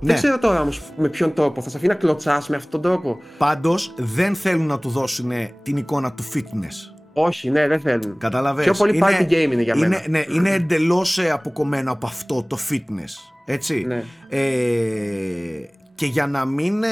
Ναι. Δεν ξέρω τώρα όμως με ποιον τρόπο. Θα σε αφήνει να κλωτσάς με αυτόν τον τρόπο. Πάντως δεν θέλουν να του δώσουν την εικόνα του fitness. Όχι, ναι, δεν θέλουν. Καταλαβες. Πιο πολύ party game είναι για μένα. Είναι, ναι, είναι εντελώς αποκομμένο από αυτό το fitness. Έτσι. Ναι. Ε, και για να μην ε,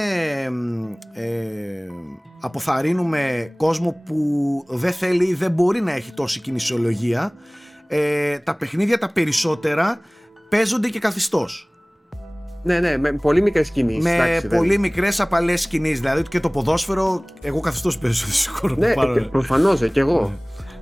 ε, αποθαρρύνουμε κόσμο που δεν θέλει ή δεν μπορεί να έχει τόση κινησιολογία, ε, τα παιχνίδια τα περισσότερα παίζονται και καθιστός. Ναι, ναι, με πολύ μικρές κινήσεις. με πολύ μικρές απαλές κινήσεις. Δηλαδή και το ποδόσφαιρο, εγώ καθιστός παίζω σίγουρα Ναι, να πάρω. προφανώς και εγώ.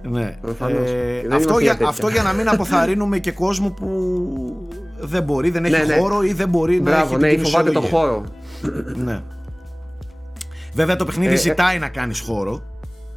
Ναι. Προφανώς. Ε, Δεν αυτό, είμαστε για, για τέτοια. αυτό για να μην αποθαρρύνουμε και κόσμο που δεν μπορεί, δεν έχει Ναι, ναι. χώρο ή δεν μπορεί να Μπράβο, έχει ναι, την ή φοβάται το κινησιολογία. χώρο. Ναι. Βέβαια το παιχνίδι Ε, ε. ζητάει να κάνεις χώρο.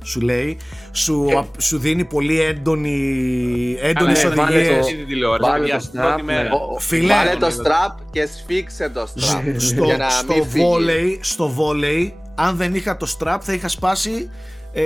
Σου λέει, σου, Και- απ- σου δίνει πολύ έντονη, έντονες Αλλά ναι, βάλε οδηγίες. το- Εσύ την τηλεόραση, βάλε παιδιά, το στην snap, πρώτη ναι. μέρα. Ο- Φίλε, Βάλε το είδα. strap και σφίξε το strap. στο, για να στο, μην φύγει. βόλεϊ, στο βόλεϊ, αν δεν είχα το strap θα είχα σπάσει ε,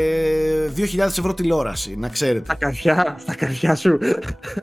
2.000 ευρώ τηλεόραση, να ξέρετε. Στα καρδιά, στα καρδιά σου.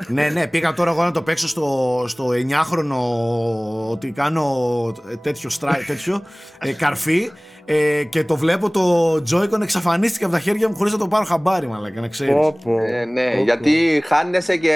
ναι, ναι, πήγα τώρα εγώ να το παίξω στο, στο 9χρονο ότι κάνω ε, τέτοιο, στρά, τέτοιο ε, καρφί ε, και το βλέπω το Joy-Con εξαφανίστηκε από τα χέρια μου χωρίς να το πάρω χαμπάρι μαλάκα, να ξέρεις. Πω, πω. Ε, ναι, Πω, πω. γιατί χάνεσαι και.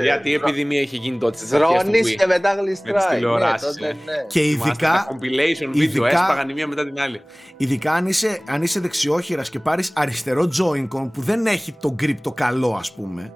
ε, Γιατί η επιδημία είχε γίνει τότε στις αρχές του Δρώνεις Wii; και μετά Με τις γλιστράει. Ναι, τηλεοράσεις, τότε, ε. ναι. Και Θυμάστε ειδικά, Τα compilation video ειδικά- έσπαγαν η μία μετά την άλλη. ειδικά αν είσαι, αν είσαι δεξιόχειρας και πάρεις αριστερό Joy-Con που δεν έχει το grip το καλό ας πούμε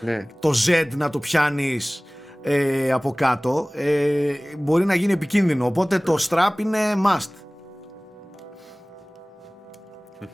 Ναι. το Z να το πιάνεις ε, από κάτω ε, μπορεί να γίνει επικίνδυνο οπότε το strap είναι must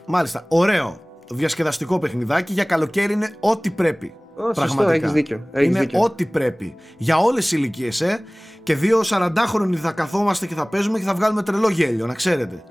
μάλιστα. Ωραίο. Διασκεδαστικό παιχνιδάκι. Για καλοκαίρι είναι ό,τι πρέπει. Ω, σωστό, έχεις δίκιο, έχεις είναι δίκιο. ό,τι πρέπει. Για όλες τις ηλικίες ε, και δύο 40χρονοι θα καθόμαστε και θα παίζουμε και θα βγάλουμε τρελό γέλιο να ξέρετε.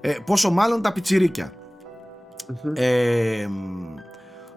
Ε, πόσο μάλλον τα πιτσιρίκια. Ε, μ,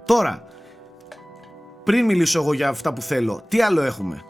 τώρα πριν μιλήσω εγώ για αυτά που θέλω τι άλλο έχουμε;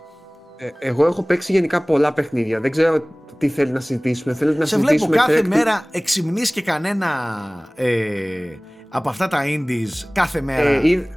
Ε, εγώ έχω παίξει γενικά πολλά παιχνίδια. Δεν ξέρω τι θέλει να συζητήσουμε. Θέλετε να σε βλέπω συζητήσουμε κάθε Trek- μέρα εξυμνείς και κανένα ε, από αυτά τα indies κάθε μέρα Ε, ή-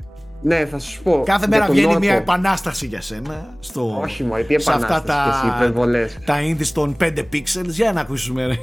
Ναι, θα σου πω. κάθε για μέρα τον βγαίνει όρκο. μια επανάσταση για σένα στο, Όχι, μωρέ, τι σε αυτά επανάσταση και εσύ, υπερβολές. τα indies των 5 pixels για να ακούσουμε ρε.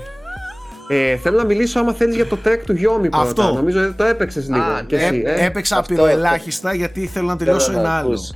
Ε, θέλω να μιλήσω άμα θέλεις για το track του Γιώμη πρώτα. Αυτό. Νομίζω ότι το έπαιξες λίγο. Α, και ναι, εσύ, ε. έπαιξα αυτό απειροελάχιστα γιατί θέλω να τελειώσω Θέλω να ένα άλλο ακούσω.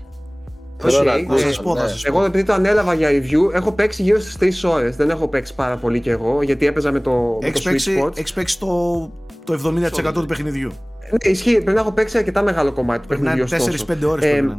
Όχι, Θέλω να ε, ακούσω, θα σας πω, θα ναι. σας πω. Εγώ επειδή το ανέλαβα για review, έχω παίξει γύρω στις 3 ώρες. Δεν έχω παίξει πάρα πολύ κι εγώ, γιατί έπαιζα με το, με έχεις το Switch παίξει, Sports. έχεις παίξει το, το 70% του παιχνιδιού ναι, ισχύει. Πρέπει να έχω παίξει αρκετά μεγάλο κομμάτι του Πρέπει να παιχνιδιού. είναι ωστόσο. 4-5 ώρες. Ε,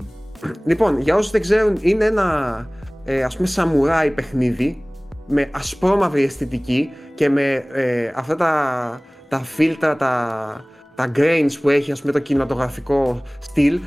Λοιπόν, για όσους δεν ξέρουν, είναι ένα ε, ας πούμε σαμουράι παιχνίδι με ασπρόμαυρη αισθητική και με ε, αυτά τα, τα φίλτρα, τα, τα grains που έχει ας πούμε το κινηματογραφικό στυλ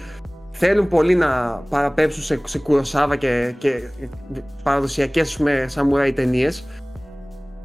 θέλουν πολύ να παραπέμψουν σε, σε Κουροσάβα και, και παραδοσιακές ας πούμε, σαμουράι ταινίες.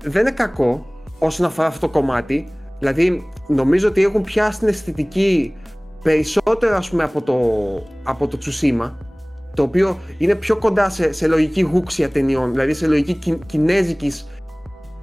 Δεν είναι κακό όσον αφορά αυτό το κομμάτι. Δηλαδή νομίζω ότι έχουν πιάσει την αισθητική περισσότερο ας πούμε από το, από το Tsushima το οποίο είναι πιο κοντά σε, σε λογική γούξια ταινιών, δηλαδή σε λογική κι, κινέζικης,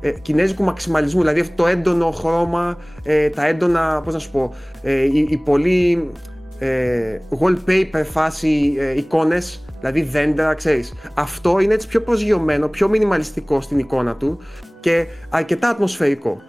ε, κινέζικου μαξιμαλισμού, δηλαδή αυτό το έντονο χρώμα, ε, τα έντονα, πώς να σου πω, ε, η, η πολύ ε, wallpaper φάση ε, εικόνες, δηλαδή δέντρα, ξέρεις. Αυτό είναι έτσι πιο προσγειωμένο, πιο μινιμαλιστικό στην εικόνα του και αρκετά ατμοσφαιρικό.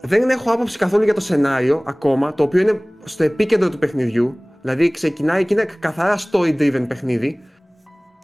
Δεν έχω άποψη καθόλου για το σενάριο ακόμα, το οποίο είναι στο επίκεντρο του παιχνιδιού. Δηλαδή ξεκινάει και είναι καθαρά story-driven παιχνίδι.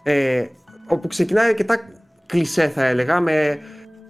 Ε, όπου ξεκινάει αρκετά κλισέ θα έλεγα, με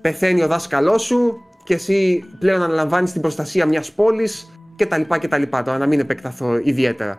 πεθαίνει ο δάσκαλός σου και εσύ πλέον αναλαμβάνεις την προστασία μιας πόλης και τα λοιπά και τα λοιπά, τώρα να μην επεκταθώ ιδιαίτερα.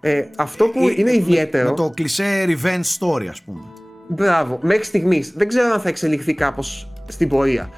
Ε, αυτό που είναι ιδιαίτερο... Με το κλισέ revenge story ας πούμε. Μπράβο, μέχρι στιγμής. Δεν ξέρω αν θα εξελιχθεί κάπως στην πορεία.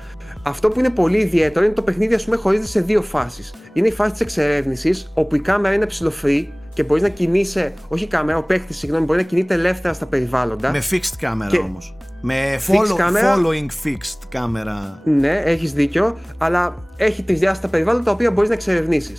Αυτό που είναι πολύ ιδιαίτερο είναι το παιχνίδι, ας πούμε, χωρίζεται σε δύο φάσεις. Είναι η φάση της εξερεύνησης, όπου η κάμερα είναι ψηλοφρή και μπορείς να κινείσαι, όχι η κάμερα, ο παίχτη, συγγνώμη, μπορεί να κινείται ελεύθερα στα περιβάλλοντα. Με fixed κάμερα Και- όμως. Με follow, κάμερα. following fixed κάμερα. Ναι, έχεις δίκιο, αλλά έχει τρισδιάστατα περιβάλλοντα τα οποία μπορείς να εξερευνησει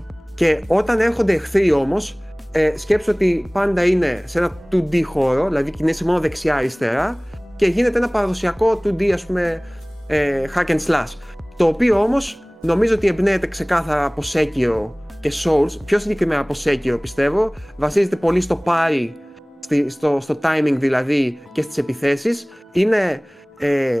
Και όταν έρχονται εχθροί όμως, ε, σκέψου ότι πάντα είναι σε ένα 2D χώρο, δηλαδή κινείσαι μόνο δεξιά-αριστερά και γίνεται ένα παραδοσιακό 2D, ας πούμε, ε, hack and slash. Το οποίο όμως νομίζω ότι εμπνέεται ξεκάθαρα από Sekiro και Souls, πιο συγκεκριμένα από Sekiro πιστεύω, βασίζεται πολύ στο πάρει, στη- στο, στο timing δηλαδή και στις επιθέσεις. Είναι ε,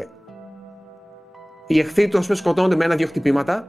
οι εχθροί του ας πούμε σκοτώνονται με ένα-δύο χτυπήματα,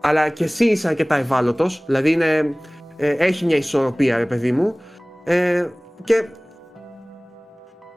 αλλά και εσύ είσαι αρκετά ευάλωτος, δηλαδή είναι, ε, έχει μια ισορροπία, ρε παιδί μου. Ε, και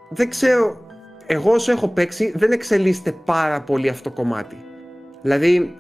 δεν ξέρω, εγώ όσο έχω παίξει, δεν εξελίσσεται πάρα πολύ αυτό το κομμάτι. Δηλαδή,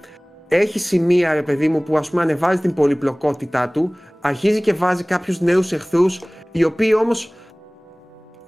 έχει σημεία, ρε παιδί μου, που ας πούμε ανεβάζει την πολυπλοκότητά του, αρχίζει και βάζει κάποιους νέους εχθρούς, οι οποίοι όμως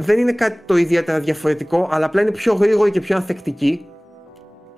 δεν είναι κάτι το ιδιαίτερα διαφορετικό, αλλά απλά είναι πιο γρήγοροι και πιο ανθεκτικοί.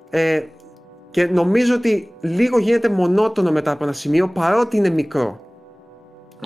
Ε, και νομίζω ότι λίγο γίνεται μονότονο μετά από ένα σημείο, παρότι είναι μικρό.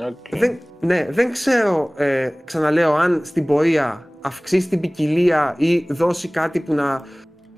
Οκ. Δεν, ναι, δεν ξέρω, ε, ξαναλέω, αν στην πορεία αυξήσει την ποικιλία ή δώσει κάτι που να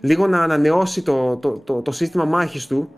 λίγο να ανανεώσει το, το, το, το σύστημα μάχης του,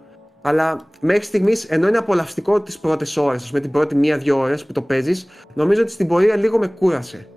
αλλά μέχρι στιγμής, ενώ είναι απολαυστικό τις πρώτες ώρες, ας πούμε την πρώτη μία-δύο ώρες που το παίζεις, νομίζω ότι στην πορεία λίγο με κούρασε.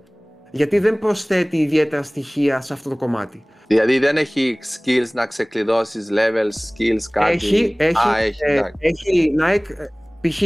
Γιατί δεν προσθέτει ιδιαίτερα στοιχεία σε αυτό το κομμάτι. Δηλαδή δεν έχει skills να ξεκλειδώσεις levels, skills, κάτι. Έχει, έχει, Α, έχει, ε, εντάξει. έχει Nike, ε, π.χ.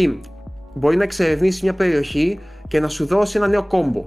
μπορεί να εξερευνήσει μια περιοχή και να σου δώσει ένα νέο κόμπο.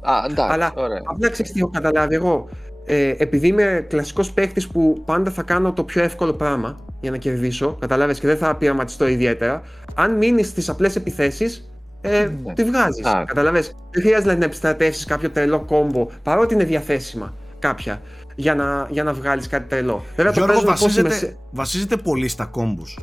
Α, εντάξει, Αλλά ωραία. απλά ξέρεις τι έχω καταλάβει εγώ. Ε, επειδή είμαι κλασικός παίχτης που πάντα θα κάνω το πιο εύκολο πράγμα για να κερδίσω, καταλάβες και δεν θα πειραματιστώ ιδιαίτερα, αν μείνεις στις απλές επιθέσεις, ε, Ναι. τη βγάζεις, Α. καταλάβες. Δεν χρειάζεται δηλαδή, να επιστρατεύσεις κάποιο τρελό κόμπο, παρότι είναι διαθέσιμα κάποια, για να, για να βγάλεις κάτι τρελό. Βέβαια το Γιώργο, παίζω πώς είμαι βασίζεται, σε- βασίζεται πολύ στα κόμπους.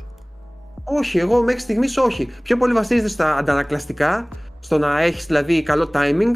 όχι, εγώ μέχρι στιγμής όχι. Πιο πολύ βασίζεται στα αντανακλαστικά, στο να έχεις δηλαδή καλό timing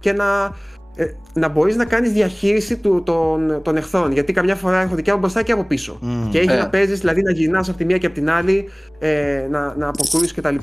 και να, ε, να μπορείς να κάνεις διαχείριση του, των, των εχθρών. Γιατί καμιά φορά έρχονται και από μπροστά και από πίσω. Μμμ. Και έχει Ε. να παίζεις, δηλαδή να γυρνάς από τη μία και από την άλλη, ε, να, να αποκρούεις κτλ.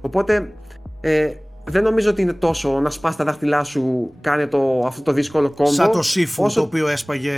Οπότε ε, δεν νομίζω ότι είναι τόσο να σπάς τα δάχτυλά σου, κάνε το, αυτό το δύσκολο κόμπο. Σαν το Sifu όσο- το οποίο έσπαγε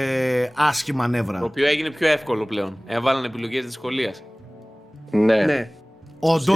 άσχημα νεύρα. Το οποίο έγινε πιο εύκολο πλέον. Έβαλαν επιλογές δυσκολίας. Ναι, ναι, Ναι. Όντω.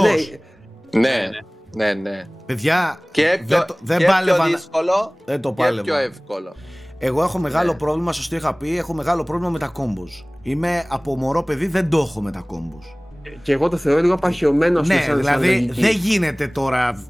Ναι, ναι, ναι. Παιδιά, Και πιο, δεν, το- δεν και πάλευα πιο να- δύσκολο Δεν το και πάλευα. πιο εύκολο. Εγώ έχω μεγάλο Ναι. πρόβλημα, σας το είχα πει, έχω μεγάλο πρόβλημα με τα κόμπους. Είμαι από μωρό παιδί, δεν το έχω με τα κόμπους. Και εγώ το θεωρώ λίγο απαρχαιωμένο ας πούμε, Ναι, σαν- σαν δηλαδή λογική. δεν γίνεται τώρα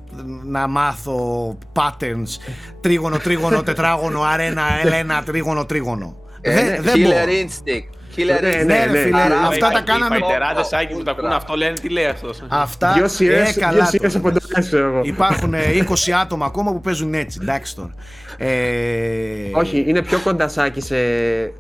να μάθω patterns τρίγωνο, τρίγωνο, τετράγωνο, αρένα, ελένα, τρίγωνο, τρίγωνο. Ε, δεν ναι, δεν Killer μπορώ. instinct. Killer Ναι, Instinct. ναι, ρε φίλε, Άρα, αυτά τα οι κάναμε- φαϊτεράδες, Άκη, που τα Ultra. ακούνε αυτό λένε τι λέει αυτός. Αυτά Δυο σειρές, ε, καλά δυο σειρές το από λες. το ξέρω εγώ. Υπάρχουν ε, 20 άτομα ακόμα που παίζουν έτσι. Εντάξει τώρα. Ε, Όχι, είναι πιο κοντασάκι σε,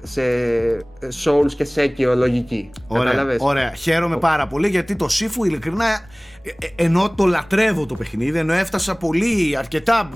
σε Souls και Sekiro λογική. Ωραία, Κατάλαβες; ωραία. Χαίρομαι πάρα πολύ γιατί το Sifu ειλικρινά ε, ε, ενώ το λατρεύω το παιχνίδι, ενώ έφτασα πολύ αρκετά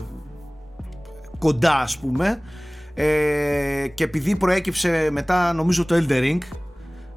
κοντά ας πούμε ε, και επειδή προέκυψε μετά νομίζω το Elder Ring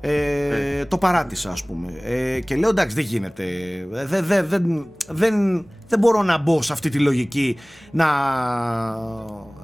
ε, το παράτησα ας πούμε. Ε, και λέω εντάξει δεν γίνεται. Δεν, δεν, δεν, δεν, δεν μπορώ να μπω σε αυτή τη λογική να,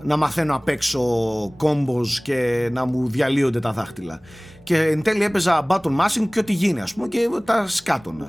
να μαθαίνω απ' έξω κόμπος και να μου διαλύονται τα δάχτυλα. Και εν τέλει έπαιζα button mashing και ό,τι γίνει ας πούμε και τα σκάτωνα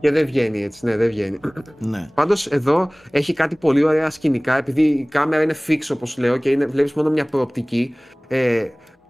Και δεν βγαίνει έτσι, ναι, δεν βγαίνει. ναι. Πάντως εδώ έχει κάτι πολύ ωραία σκηνικά, επειδή η κάμερα είναι fix όπως λέω και είναι, βλέπεις μόνο μια προοπτική. Ε,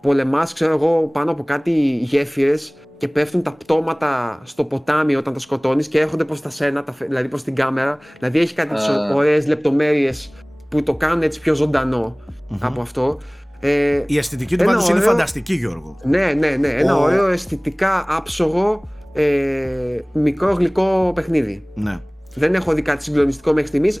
πολεμάς, ξέρω εγώ, πάνω από κάτι γέφυρες και πέφτουν τα πτώματα στο ποτάμι όταν τα σκοτώνεις και έρχονται προς τα σένα, τα, φε- δηλαδή προς την κάμερα. Δηλαδή έχει κάτι τις Α. ωραίες λεπτομέρειες που το κάνουν έτσι πιο ζωντανό από αυτό. Ε, η αισθητική του Ένα πάντως είναι ωραίο- φανταστική Γιώργο ναι, ναι, ναι. Ένα Ο- ωραίο αισθητικά άψογο ε, μικρό γλυκό παιχνίδι. ναι. Δεν έχω δει κάτι συγκλονιστικό μέχρι στιγμής,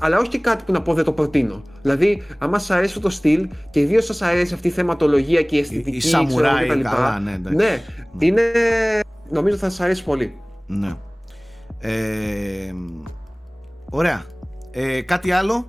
αλλά όχι και κάτι που να πω δεν το προτείνω. Δηλαδή, άμα σα αρέσει αυτό το στυλ και ιδίως σας αρέσει αυτή η θεματολογία και η αισθητική. η ξέρω εγώ, σαμουράι, κτλ. καλά, ναι, εντάξει. ναι, είναι. Νομίζω θα σας αρέσει πολύ. Ναι. Ε, ωραία. Ε, κάτι άλλο;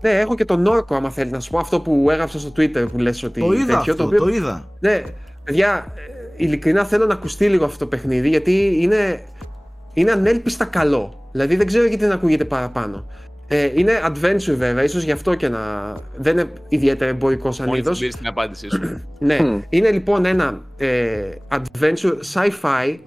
Ναι, έχω και τον Όρκο, άμα θέλεις να σου πω αυτό που έγραψα στο Twitter που λες ότι. Το είδα τέτοιο, αυτό, οποίο- το είδα. Ναι, παιδιά, ε, ειλικρινά θέλω να ακουστεί λίγο αυτό το παιχνίδι γιατί είναι, είναι ανέλπιστα καλό. Δηλαδή δεν ξέρω γιατί να ακούγεται παραπάνω. Ε, είναι adventure βέβαια, ίσως γι' αυτό και να. Δεν είναι ιδιαίτερα εμπορικό σαν Μόλις είδος. την πήρες την απάντησή σου. Ναι, Μμ. είναι λοιπόν ένα ε, adventure sci-fi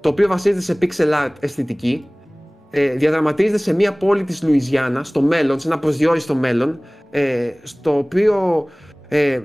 το οποίο βασίζεται σε pixel art αισθητική. Ε, διαδραματίζεται σε μια πόλη της Λουιζιάννα, στο μέλλον, σε ένα προσδιορίστο μέλλον, ε, στο οποίο ε,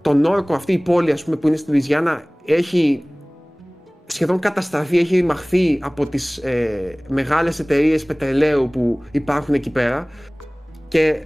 τον όρκο, αυτή η πόλη ας πούμε, που είναι στη Λουιζιάννα, έχει σχεδόν καταστραφεί, έχει μαχθεί από τις ε, μεγάλες εταιρείες πετρελαίου που υπάρχουν εκεί πέρα και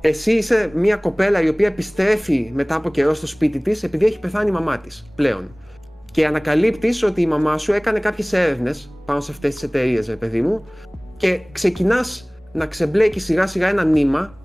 εσύ είσαι μια κοπέλα η οποία επιστρέφει μετά από καιρό στο σπίτι της επειδή έχει πεθάνει η μαμά της πλέον. Και ανακαλύπτεις ότι η μαμά σου έκανε κάποιες έρευνες πάνω σε αυτές τις εταιρείες, ρε παιδί μου, και ξεκινάς να ξεμπλέκεις σιγά σιγά ένα νήμα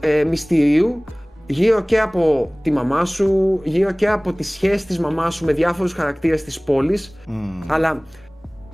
ε, μυστηρίου γύρω και από τη μαμά σου, γύρω και από τη σχέση της μαμάς σου με διάφορους χαρακτήρες της πόλης, Μμμ. αλλά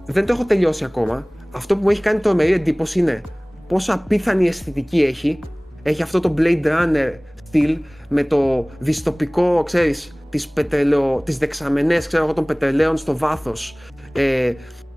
δεν το έχω τελειώσει ακόμα. Αυτό που μου έχει κάνει τρομερή εντύπωση είναι πόσο απίθανη αισθητική έχει. Έχει αυτό το Blade Runner στυλ με το δυστοπικό, ξέρεις, τις, πετρελαιο, τις δεξαμενές, ξέρω εγώ, των πετρελαίων στο βάθος. Ε,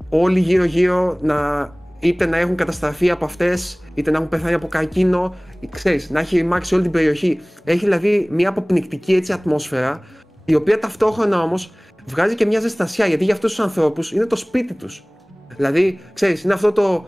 όλοι γύρω γύρω να είτε να έχουν καταστραφεί από αυτές, είτε να έχουν πεθάνει από καρκίνο, ξέρεις, να έχει ρημάξει όλη την περιοχή. Έχει δηλαδή μια αποπνικτική έτσι ατμόσφαιρα, η οποία ταυτόχρονα όμως βγάζει και μια ζεστασιά, γιατί για αυτούς τους ανθρώπους είναι το σπίτι τους. Δηλαδή, ξέρεις, είναι αυτό το...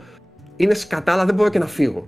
Είναι σκατά, αλλά δεν μπορώ και να φύγω.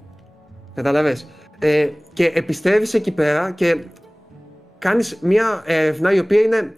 Καταλαβες. Ε, και επιστρέφεις εκεί πέρα και κάνεις μια έρευνα η οποία είναι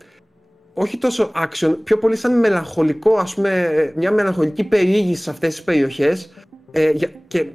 όχι τόσο action, πιο πολύ σαν μελαγχολικό, ας πούμε, μια μελαγχολική περιήγηση σε αυτές τις περιοχές ε, για- και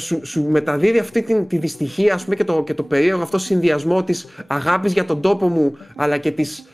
σου, σου μεταδίδει αυτή την, τη δυστυχία ας πούμε, και, το, και το περίεργο αυτό συνδυασμό της αγάπης για τον τόπο μου αλλά και της,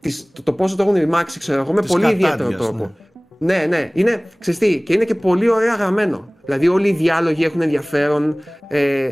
της, το, το πόσο το έχουν ρημάξει ξέρω εγώ με Της πολύ ιδιαίτερο κατάντιας, τρόπο. Ναι, ναι, είναι, ξέρεις τι, και είναι και πολύ ωραία γραμμένο. Δηλαδή όλοι οι διάλογοι έχουν ενδιαφέρον. Ε,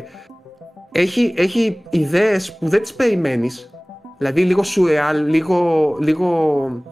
έχει, έχει ιδέες που δεν τις περιμένεις. Δηλαδή λίγο surreal, λίγο, λίγο,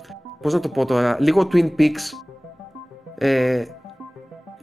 πώς να το πω τώρα, λίγο Twin Peaks. Ε,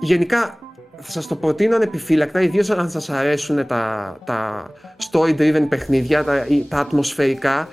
γενικά θα σας το προτείνω ανεπιφύλακτα, ιδίως αν σας αρέσουν τα, τα story-driven παιχνίδια, τα, ή- τα ατμοσφαιρικά.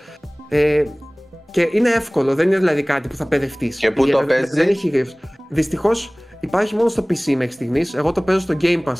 Ε, και είναι εύκολο, δεν είναι δηλαδή κάτι που θα παιδευτείς. Και πού το Γιατί παίζεις; Δεν έχει γρήφους. Δυστυχώς υπάρχει μόνο στο PC μέχρι στιγμής. Εγώ το παίζω στο Game Pass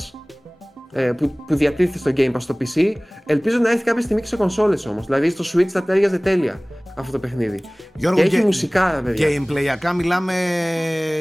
ε, που, που διατίθεται στο Game Pass στο PC. Ελπίζω να έρθει κάποια στιγμή και σε κονσόλες όμως. Δηλαδή στο Switch θα τέριαζε τέλεια αυτό το παιχνίδι. Γιώργο, και έχει και- μουσικά, παιδιά. Gameplayακά μιλάμε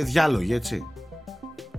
διάλογοι, έτσι.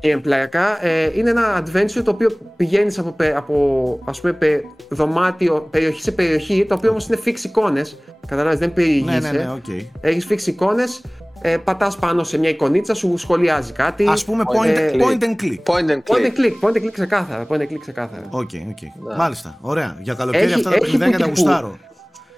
Gameplayακά ε, είναι ένα adventure το οποίο πηγαίνεις από, πε- από ας πούμε, πε- δωμάτιο, περιοχή σε περιοχή, το οποίο όμως είναι fix εικόνες. Καταλάβεις, δεν Ναι, περιηγείσαι. ναι, ναι, οκ. Έχεις fix εικόνες, ε, πατάς πάνω σε μια εικονίτσα, σου σχολιάζει κάτι. Ας πούμε point, Ε, point and click. Point and Point and click. click, point and click ξεκάθαρα, point and click ξεκάθαρα. Οκ, οκ. Μάλιστα. Ωραία. Για καλοκαίρι Έχει- αυτά τα έχει παιχνιδάκια τα που και που. γουστάρω.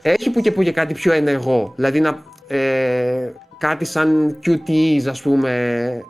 έχει που και που και κάτι πιο ενεργό. Δηλαδή να, ε, κάτι σαν QTEs, ας πούμε, ε,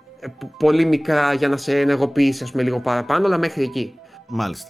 πολύ μικρά για να σε ενεργοποιήσει ας πούμε, λίγο παραπάνω, αλλά μέχρι εκεί. Μάλιστα.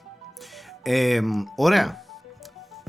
Ε, ωραία.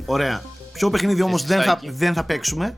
Ωραία. Ποιο παιχνίδι όμως δεν θα, δεν θα παίξουμε.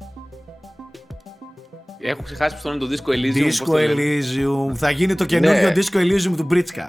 Έχω ξεχάσει πως είναι το Disco Elysium. Disco Elysium. Θα γίνει το καινούργιο Ναι. Disco Elysium του Μπρίτσκα.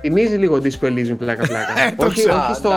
Θυμίζει λίγο Disco Elysium πλάκα πλάκα. Ε, το όχι, ξέρω. όχι, στο,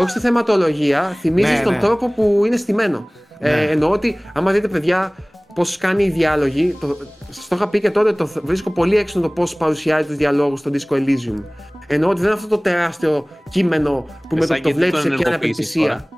όχι στη θεματολογία, θυμίζει Ναι, τον ναι. τρόπο που είναι στημένο. Ναι. Ε, εννοώ ότι άμα δείτε παιδιά πώς κάνει οι διάλογοι, το, σας το είχα πει και τότε, το θ- βρίσκω πολύ έξυπνο το πώς παρουσιάζει τους διαλόγους στο Disco Elysium. Εννοώ ότι δεν είναι αυτό το τεράστιο κείμενο που με το σαν που το και τι βλέπεις τον σε μια ενεργοποιήσεις απελπισία.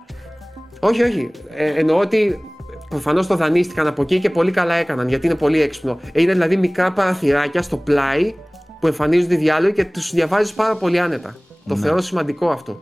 Όχι, όχι. Ε, εννοώ ότι προφανώς το δανείστηκαν από εκεί και πολύ καλά έκαναν γιατί είναι πολύ έξυπνο. Ε, Είναι δηλαδή μικρά παραθυράκια στο πλάι που εμφανίζονται οι διάλογοι και τους διαβάζεις πάρα πολύ άνετα. Το Ναι. θεωρώ σημαντικό αυτό.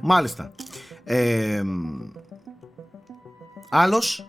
Μάλιστα. Ε, άλλος;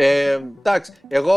Ε, εντάξει, εγώ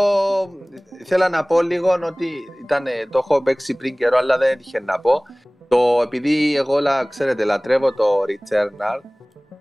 ήθελα να πω λίγο ότι ήταν, το έχω παίξει πριν καιρό, αλλά δεν έτυχε να πω. Το, επειδή εγώ, λα, ξέρετε, λατρεύω το Returnal,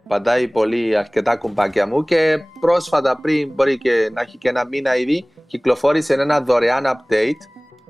παντάει πολύ αρκετά κουμπάκια μου και πρόσφατα πριν, μπορεί και να έχει και ένα μήνα ήδη, κυκλοφόρησε ένα δωρεάν update,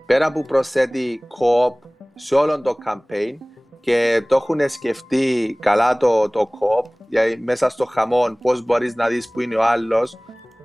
πέρα που προσθέτει co-op σε όλο το campaign και το έχουν σκεφτεί καλά το, το co-op, γιατί μέσα στο χαμόν πώς μπορείς να δεις που είναι ο άλλος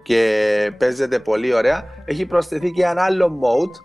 και παίζεται πολύ ωραία. Έχει προσθεθεί και ένα άλλο mode,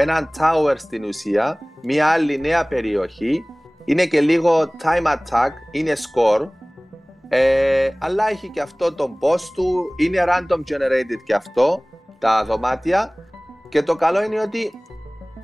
ένα tower στην ουσία, μια άλλη νέα περιοχή. Είναι και λίγο time attack, είναι score. Ε, αλλά έχει και αυτό τον boss του, είναι random generated και αυτό, τα δωμάτια. Και το καλό είναι ότι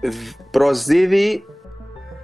δ- προσδίδει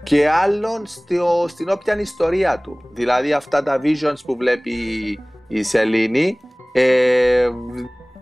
και άλλον στο, στην όποια ιστορία του. Δηλαδή αυτά τα visions που βλέπει η Σελήνη ε,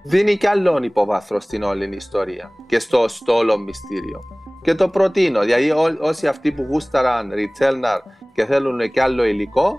δίνει και άλλον υποβάθρο στην όλη ιστορία και στο, στο όλο μυστήριο. Και το προτείνω, δηλαδή ό, όσοι αυτοί που γούσταραν Returnal και θέλουν και άλλο υλικό,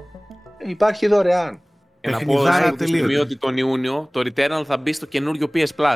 υπάρχει δωρεάν. Και να πω Παιχνιδάρα σε αυτή τη στιγμή τελείωτη. ότι τον Ιούνιο το Returnal θα μπει στο καινούριο PS Plus.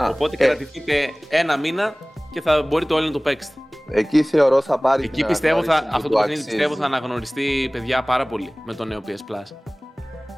Α, Οπότε ε. κρατηθείτε ένα μήνα και θα μπορείτε όλοι να το παίξετε. Εκεί θεωρώ θα πάρει Εκεί την πιστεύω θα, αναγνώριση που αυτό του το παιχνίδι αξίζει. πιστεύω θα αναγνωριστεί παιδιά πάρα πολύ με το νέο PS Plus.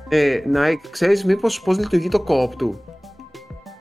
Ε, να ξέρεις μήπως πώς λειτουργεί το co-op του;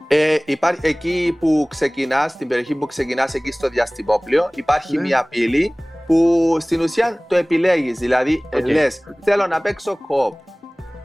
Ε, υπάρχει, εκεί που ξεκινάς, στην περιοχή που ξεκινάς εκεί στο διαστημόπλιο, υπάρχει Ναι. μια πύλη που στην ουσία το επιλέγεις. Δηλαδή Οκ. λες, θέλω να παίξω co-op.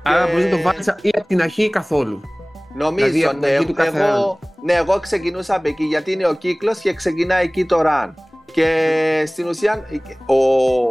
Άρα Και μπορείς να το βάλεις ή από την αρχή ή καθόλου. Νομίζω, δηλαδή από την ναι, αρχή του κάθε εγώ, ναι, εγώ ξεκινούσα από εκεί γιατί είναι ο κύκλος και ξεκινάει εκεί το run. Και στην ουσία ο,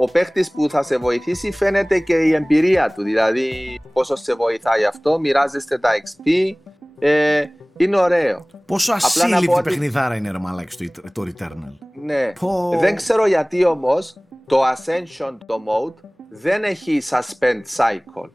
ο παίχτης που θα σε βοηθήσει φαίνεται και η εμπειρία του, δηλαδή πόσο σε βοηθάει αυτό, μοιράζεστε τα XP, ε, είναι ωραίο. Πόσο Απλά να πω ασύλληπτη ότι- παιχνιδάρα είναι ρε μαλάκι το, το Returnal. Ναι. Πω. Δεν ξέρω γιατί όμως το Ascension, το mode, δεν έχει suspend cycle.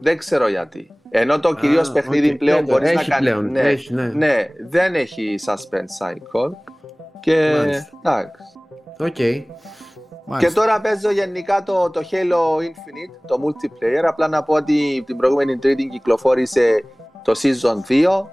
Δεν ξέρω γιατί. Ενώ το κυρίως Α, παιχνίδι οκ. πλέον Ναι, το μπορείς έχει να κάνεις... πλέον, Ναι, έχει, ναι. ναι, δεν έχει suspend cycle. Και Μάλιστα. εντάξει. Οκ. Και Μάλιστα. τώρα παίζω γενικά το, το Halo Infinite, το multiplayer. Απλά να πω ότι την προηγούμενη Τρίτη κυκλοφόρησε το Season 2.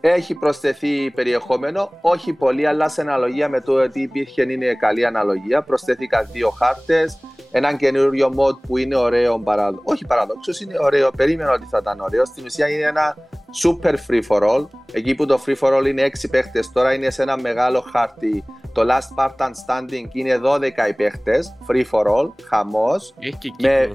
Έχει προσθεθεί περιεχόμενο, όχι πολύ, αλλά σε αναλογία με το ότι υπήρχε είναι καλή αναλογία. Προσθέθηκαν δύο χάρτες, έναν καινούριο mode που είναι ωραίο, παραδο... όχι παραδόξως, είναι ωραίο, περίμενα ότι θα ήταν ωραίο. Στην ουσία είναι ένα super free for all. Εκεί που το free for all είναι 6 παίχτες, τώρα είναι σε ένα μεγάλο χάρτη. Το Last Spartan Standing είναι 12 οι παίχτες, free for all, χαμός. Έχει και Με- κύκλο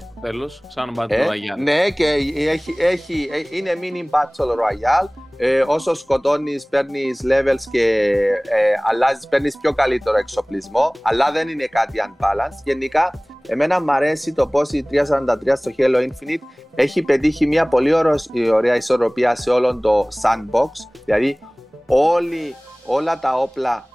στο τέλος, σαν Battle Ε, Royale. ναι, και έχει, έχει, ε, είναι mini battle royale. Ε, όσο σκοτώνεις παίρνεις levels και ε, αλλάζεις, παίρνεις πιο καλύτερο εξοπλισμό, αλλά δεν είναι κάτι unbalanced. Γενικά, εμένα μου αρέσει το πώς η 343 στο Halo Infinite έχει πετύχει μια πολύ ωραίος- ωραία ισορροπία σε όλο το sandbox. Δηλαδή, όλοι, όλα τα όπλα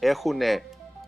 έχουν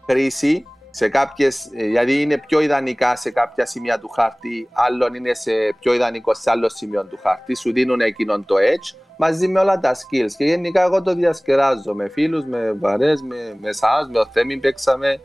χρήση σε κάποιες, ε, δηλαδή είναι πιο ιδανικά σε κάποια σημεία του χάρτη, άλλον είναι σε πιο ιδανικό σε άλλο σημείο του χάρτη, σου δίνουν εκείνον το edge, μαζί με όλα τα skills. Και γενικά εγώ το διασκεδάζω με φίλους, με βαρές, με, με εσάς, με ο Θέμη παίξαμε.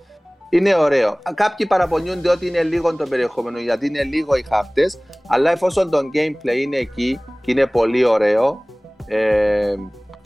Είναι ωραίο. Α, Κάποιοι παραπονιούνται ότι είναι λίγο το περιεχόμενο, γιατί είναι λίγο οι χάρτες, αλλά εφόσον το gameplay είναι εκεί και είναι πολύ ωραίο, ε,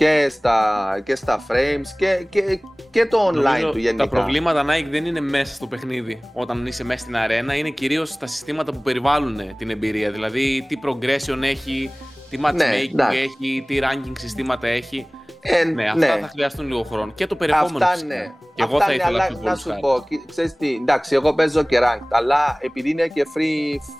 και, στα, και στα frames και, και, και το online Νομίζω του γενικά. Τα προβλήματα Nike δεν είναι μέσα στο παιχνίδι όταν είσαι μέσα στην αρένα, είναι κυρίως στα συστήματα που περιβάλλουν την εμπειρία. Δηλαδή τι progression έχει, τι matchmaking Ναι, εντάξει. έχει, τι ranking συστήματα έχει. Ε, Ναι, αυτά θα χρειαστούν λίγο χρόνο. Και το περιεχόμενο Αυτά φυσικά. ναι. Και εγώ Αυτά θα ναι, ήθελα αλλά πιο να πολύ σου χάρη. πω, κοι- ξέρεις τι, εντάξει, εγώ παίζω και ranked, αλλά επειδή είναι και free,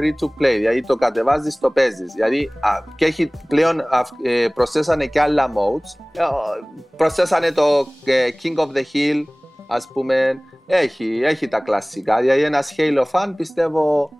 free to play, δηλαδή το κατεβάζεις, το παίζεις. Δηλαδή, α, και έχει πλέον, α, ε, προσθέσανε και άλλα modes. Ε, ο, προσθέσανε το ε, King of the Hill, ας πούμε. Έχει, έχει τα κλασικά. Δηλαδή, ένας Halo fan, πιστεύω,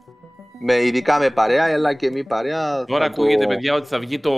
με, ειδικά με παρέα, αλλά και μη παρέα. Τώρα θα το- ακούγεται, παιδιά, ότι θα βγει, το...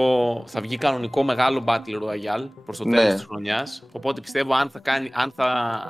θα βγει κανονικό μεγάλο Battle Royale προς το Ναι. τέλος της χρονιάς. Οπότε πιστεύω αν θα, κάνει... αν θα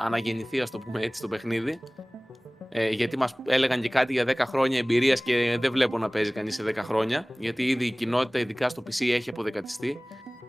αναγεννηθεί, ας το πούμε έτσι, το παιχνίδι. Ε, γιατί μας έλεγαν και κάτι για 10 χρόνια εμπειρίας και δεν βλέπω να παίζει κανείς σε 10 χρόνια. Γιατί ήδη η κοινότητα, ειδικά στο PC, έχει αποδεκατιστεί.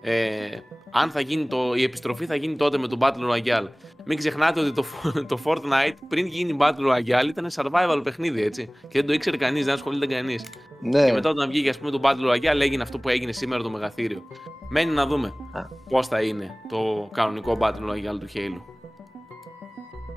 Ε, αν θα γίνει το, η επιστροφή θα γίνει τότε με το Battle Royale. Μην ξεχνάτε ότι το, το Fortnite πριν γίνει Battle Royale ήταν survival παιχνίδι, έτσι. Και δεν το ήξερε κανείς, δεν ασχολείται κανείς. Ναι. Και μετά όταν βγήκε ας πούμε το Battle Royale έγινε αυτό που έγινε σήμερα το μεγαθύριο. Μένει να δούμε Α. πώς θα είναι το κανονικό Battle Royale του Halo.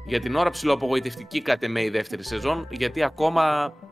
Για την ώρα ψηλοαπογοητευτική κατ' εμέ η δεύτερη σεζόν, γιατί ακόμα πε- ε,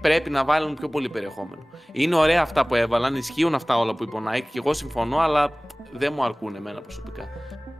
πρέπει να βάλουν πιο πολύ περιεχόμενο. Είναι ωραία αυτά που έβαλαν, ισχύουν αυτά όλα που είπε ο Nike και εγώ συμφωνώ, αλλά δεν μου αρκούν εμένα προσωπικά.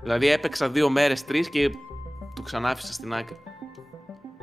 Δηλαδή έπαιξα δύο μέρες, τρεις και το ξανά άφησα στην άκρη.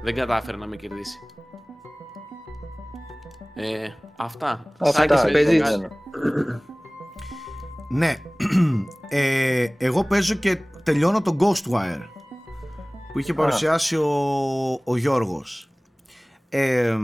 Δεν κατάφερε να με κερδίσει. Ε, αυτά. Αυτά, Σάκη, Σάκης, παίζεις; ναι. Ναι, ε, εγώ παίζω και τελειώνω το Ghostwire που είχε παρουσιάσει ο, ο Γιώργος. Ε,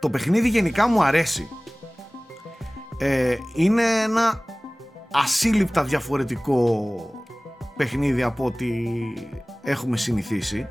το παιχνίδι γενικά μου αρέσει. Ε, είναι ένα ασύλληπτα διαφορετικό παιχνίδι από ό,τι έχουμε συνηθίσει.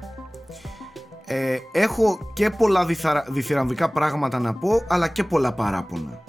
Ε, έχω και πολλά διθαρα- διθυραμβικά πράγματα να πω, αλλά και πολλά παράπονα.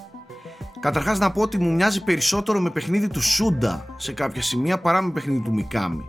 Καταρχάς να πω ότι μου μοιάζει περισσότερο με παιχνίδι του Σούντα σε κάποια σημεία παρά με παιχνίδι του Μικάμι.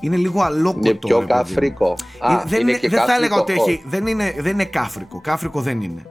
Είναι λίγο αλόκοτο. Είναι πιο ρε παιδί μου. κάφρικο. Α, Ε, δεν, είναι, και δεν θα έλεγα ότι κάφρικο. έχει. Δεν είναι, δεν είναι κάφρικο. Κάφρικο δεν είναι.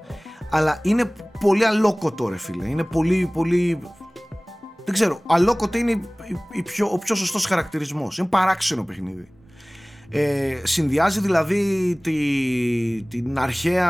Αλλά είναι πολύ αλόκοτο, ρε φίλε. Είναι πολύ, πολύ. Δεν ξέρω. Αλόκοτο είναι η- η πιο, ο πιο σωστός χαρακτηρισμός. Είναι παράξενο παιχνίδι. Ε, συνδυάζει δηλαδή τη, την αρχαία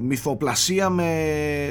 μυθοπλασία με,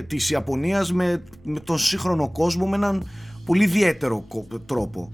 της Ιαπωνίας με, με τον σύγχρονο κόσμο με έναν πολύ ιδιαίτερο κο- τρόπο.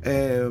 Ε,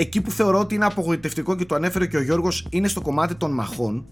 εκεί που θεωρώ ότι είναι απογοητευτικό και το ανέφερε και ο Γιώργος είναι στο κομμάτι των μαχών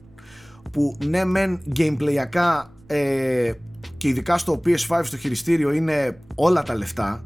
που ναι μεν gameplayακά ε, και ειδικά στο PS5 στο χειριστήριο είναι όλα τα λεφτά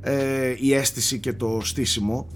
ε, η αίσθηση και το στήσιμο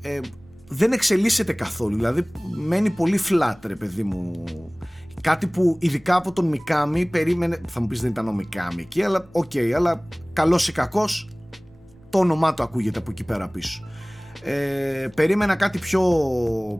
ε, δεν εξελίσσεται καθόλου. Δηλαδή μένει πολύ flat ρε παιδί μου. Κάτι που ειδικά από τον Μικάμι περίμενε θα μου πεις δεν ήταν ο Μικάμι εκεί αλλά οκ αλλά καλός ή κακός το όνομά του ακούγεται από εκεί πέρα πίσω ε, περίμενα κάτι πιο,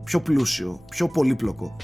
πιο πλούσιο πιο πολύπλοκο.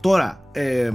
Τώρα ε,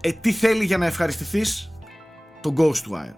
ε, τι θέλει για να ευχαριστηθείς το Ghostwire;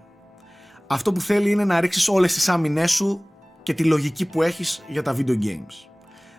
Αυτό που θέλει είναι να ρίξεις όλες τις άμυνές σου και τη λογική που έχεις για τα video games.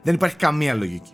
Δεν υπάρχει καμία λογική.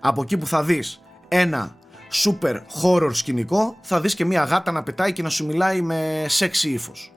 Από εκεί που θα δεις ένα super horror σκηνικό θα δεις και μια γάτα να πετάει και να σου μιλάει με sexy ύφος.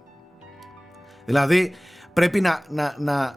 Δηλαδή πρέπει να, να, να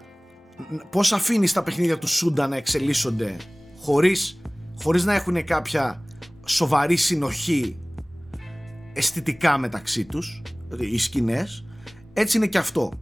πώς αφήνεις τα παιχνίδια του Σούντα να εξελίσσονται χωρίς, χωρίς να έχουν κάποια σοβαρή συνοχή αισθητικά μεταξύ τους δηλαδή οι σκηνές. Έτσι είναι και αυτό.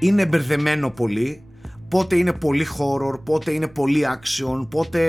Είναι μπερδεμένο πολύ. Πότε είναι πολύ horror πότε είναι πολύ action πότε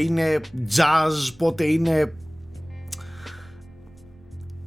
είναι jazz πότε είναι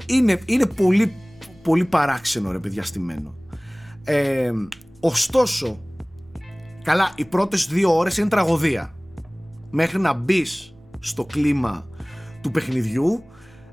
είναι, είναι πολύ πολύ παράξενο ρε παιδιά στημένο ε, ωστόσο καλά οι πρώτες δύο ώρες είναι τραγωδία μέχρι να μπεις στο κλίμα του παιχνιδιού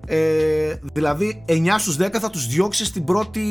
ε, δηλαδή 9 στους 10 θα τους διώξεις την πρώτη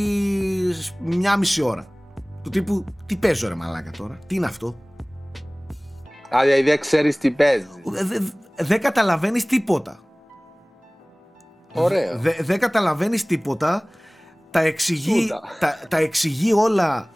μια μισή ώρα του τύπου τι παίζω ρε μαλάκα τώρα τι είναι αυτό; Α, δηλαδή δεν ξέρεις τι παίζεις. δεν δε, δεν καταλαβαίνεις τίποτα Ωραίο. δεν δεν καταλαβαίνεις τίποτα τα εξηγεί, Τούτα. τα, τα εξηγεί όλα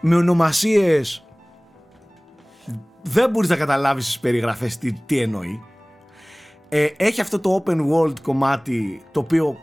με ονομασίες δεν μπορείς να καταλάβεις τις περιγραφές τι, τι εννοεί ε, έχει αυτό το open world κομμάτι το οποίο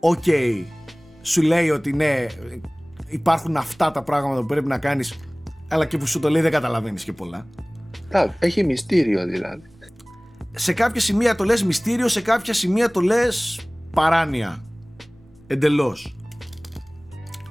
οκ σου λέει ότι ναι υπάρχουν αυτά τα πράγματα που πρέπει να κάνεις αλλά και που σου το λέει δεν καταλαβαίνεις και πολλά Α, Έχει μυστήριο δηλαδή. σε κάποια σημεία το λες μυστήριο, σε κάποια σημεία το λες παράνοια. Εντελώς.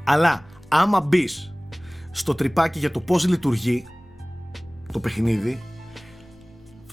Αλλά άμα μπεις στο τρυπάκι για το πώς λειτουργεί το παιχνίδι,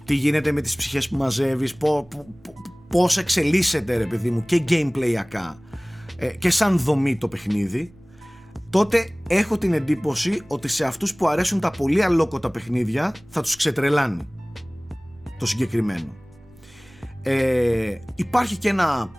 τι γίνεται με τις ψυχές που μαζεύεις, πό, πό- πό- πώς εξελίσσεται ρε παιδί μου και gameplayακά ε, και σαν δομή το παιχνίδι, τότε έχω την εντύπωση ότι σε αυτούς που αρέσουν τα πολύ αλόκοτα παιχνίδια θα τους ξετρελάνει το συγκεκριμένο. Ε, υπάρχει και ένα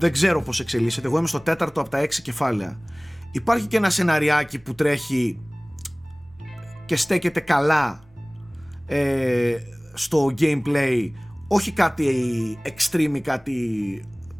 δεν ξέρω πώς εξελίσσεται. Εγώ είμαι στο τέταρτο από τα έξι κεφάλαια. Υπάρχει και ένα σεναριάκι που τρέχει και στέκεται καλά ε, στο gameplay. Όχι κάτι extreme ή κάτι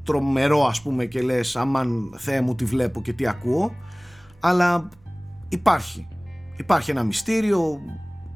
τρομερό ας πούμε και λες αμάν Θεέ μου τι βλέπω και τι ακούω αλλά υπάρχει. Υπάρχει ένα μυστήριο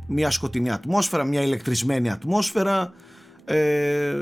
μια σκοτεινή ατμόσφαιρα μια ηλεκτρισμένη ατμόσφαιρα ε,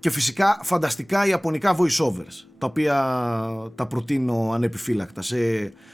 και φυσικά φανταστικά ιαπωνικά voiceovers τα οποία τα προτείνω ανεπιφύλακτα σε,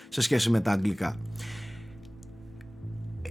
σε σχέση με τα αγγλικά.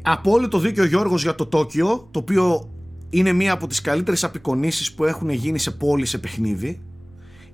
Απόλυτο δίκιο ο Γιώργος για το Τόκιο το οποίο είναι μία από τις καλύτερες απεικονίσεις που έχουν γίνει σε πόλη σε παιχνίδι.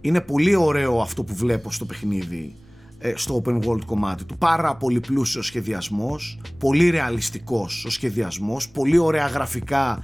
Είναι πολύ ωραίο αυτό που βλέπω στο παιχνίδι ε, στο open world κομμάτι του. Πάρα πολύ πλούσιος σχεδιασμός πολύ ρεαλιστικός ο σχεδιασμός πολύ ωραία γραφικά τα-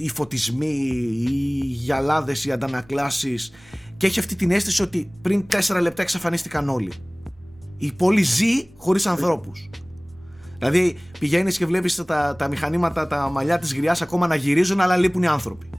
οι φωτισμοί, οι γυαλάδες, οι αντανακλάσεις και έχει αυτή την αίσθηση ότι πριν 4 λεπτά εξαφανίστηκαν όλοι η πόλη ζει χωρίς ανθρώπους Δηλαδή πηγαίνεις και βλέπεις τα, τα μηχανήματα, τα μαλλιά της γριάς ακόμα να γυρίζουν αλλά λείπουν οι άνθρωποι.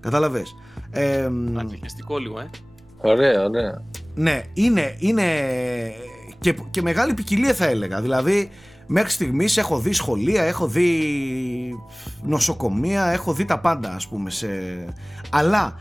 Κατάλαβες. Ε, Αντιχεστικό λίγο, ε. Ωραία, ωραία. ναι, είναι, είναι και, και μεγάλη ποικιλία θα έλεγα. Δηλαδή μέχρι στιγμής έχω δει σχολεία, έχω δει νοσοκομεία, έχω δει τα πάντα ας πούμε. Σε... Αλλά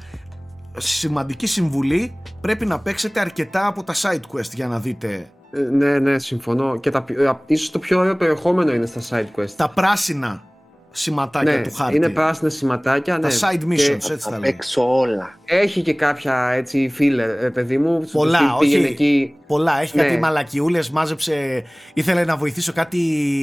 σημαντική συμβουλή πρέπει να παίξετε αρκετά από τα side quest για να δείτε Ε, ναι, ναι, συμφωνώ. Και τα, πιο- ε, ίσως το πιο ωραίο περιεχόμενο είναι στα side quest. τα πράσινα σηματάκια ναι, του χάρτη. είναι πράσινα σηματάκια. τα ναι. side Και missions, έτσι Θα τα λέει. παίξω όλα. Έχει και κάποια έτσι filler, ε, παιδί μου. στο Πολλά, στυλ πήγαινε όχι. εκεί. Πολλά. Έχει Ναι. κάτι μαλακιούλες, μάζεψε. Ήθελε να βοηθήσω κάτι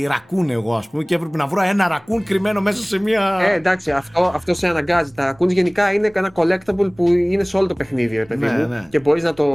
ρακούν εγώ, ας πούμε, και έπρεπε να βρω ένα ρακούν κρυμμένο μέσα σε μία. Ε, εντάξει, αυτό, αυτό σε αναγκάζει. Τα raccoons γενικά είναι ένα collectible που είναι σε όλο το παιχνίδι, ρε παιδί Ναι, μου. ναι. Και μπορείς να, το,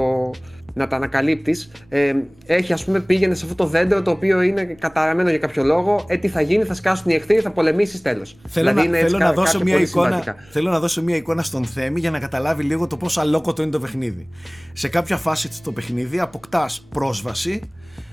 να τα ανακαλύπτεις. Ε, έχει, ας πούμε, πήγαινε σε αυτό το δέντρο το οποίο είναι καταραμένο για κάποιο λόγο. Ε, τι θα γίνει, θα σκάσουν οι εχθροί, θα πολεμήσεις τέλος. Θέλω, να, θέλω, να δώσω μια εικόνα, Σημαντικά. θέλω να δώσω μια εικόνα στον Θέμη για να καταλάβει λίγο το πόσο αλόκοτο είναι το παιχνίδι. Σε κάποια φάση στο παιχνίδι αποκτάς πρόσβαση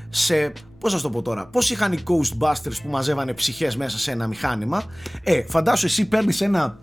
σε. Πώς να σου το πω τώρα, Πώς είχαν οι Ghostbusters που μαζεύανε ψυχές μέσα σε ένα μηχάνημα. Ε, φαντάσου εσύ παίρνεις ένα,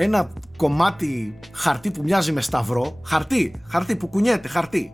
ένα κομμάτι χαρτί που μοιάζει με σταυρό. Χαρτί, χαρτί που κουνιέται, χαρτί.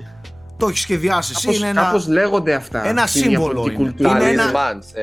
το έχεις σχεδιάσει εσύ. Κάπως, Είναι ένα, κάπως λέγονται αυτά. ένα στην σύμβολο Ιαπωνική είναι. κουλτούρα. Είναι ένα- Talismans,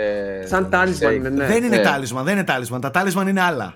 ε, Σαν τάλισμα shape. είναι, ναι. δεν είναι ναι. τάλισμα, δεν είναι τάλισμα. Τα τάλισμα είναι άλλα.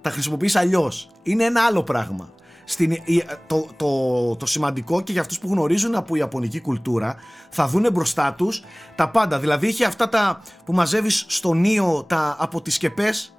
Τα χρησιμοποιείς αλλιώς. Είναι ένα άλλο πράγμα. Στην, η- το, το, το σημαντικό και για αυτούς που γνωρίζουν από ιαπωνική κουλτούρα θα δούνε μπροστά τους τα πάντα. Δηλαδή είχε αυτά τα που μαζεύεις στο νίο τα, από τις σκεπές.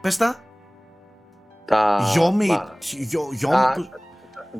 Πες τα. Τα... Γιόμι. μα- γιο- γιόμι, Α, πώς-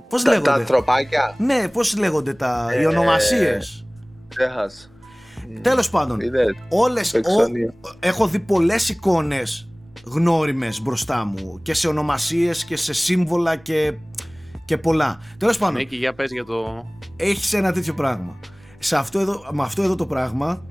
Πώς τα, τα λέγονται. τροπάκια. Ναι, πώς λέγονται τα, οι Ε, ονομασίες. Ξέχασα. Τέλος πάντων. Είδες. Όλες, Το ο, εξωνείο. έχω δει πολλές εικόνες γνώριμες μπροστά μου και σε ονομασίες και σε σύμβολα και, και πολλά. Τέλος πάντων, Ναι, και για πες για το... έχεις ένα τέτοιο πράγμα. Σε αυτό εδώ, με αυτό εδώ το πράγμα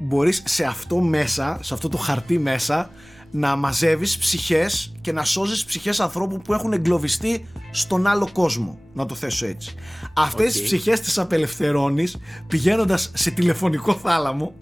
μπορείς σε αυτό μέσα, σε αυτό το χαρτί μέσα να μαζεύεις ψυχές και να σώζεις ψυχές ανθρώπων που έχουν εγκλωβιστεί στον άλλο κόσμο. Να το θέσω έτσι. Αυτές Οκ. τις ψυχές τις απελευθερώνεις πηγαίνοντας σε τηλεφωνικό θάλαμο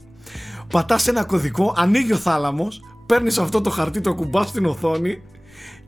πατάς ένα κωδικό, ανοίγει ο θάλαμος, παίρνεις αυτό το χαρτί, το ακουμπάς στην οθόνη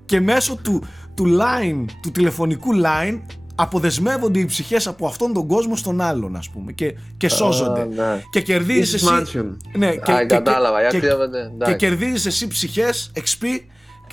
και μέσω του, του line, του τηλεφωνικού line αποδεσμεύονται οι ψυχές από αυτόν τον κόσμο στον άλλον ας πούμε και, και σώζονται ναι. και κερδίζεις Mrs. εσύ Mansion. ναι, και, Α, και- κατάλαβα, και, γιατί και, έβαλε, εντάξει. και κερδίζεις εσύ ψυχές XP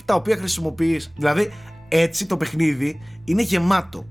τα οποία χρησιμοποιείς δηλαδή έτσι το παιχνίδι είναι γεμάτο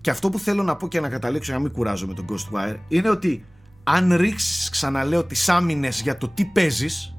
και αυτό που θέλω να πω και να καταλήξω για να μην κουράζω με τον Ghostwire είναι ότι αν ρίξεις ξαναλέω τις άμυνες για το τι παίζεις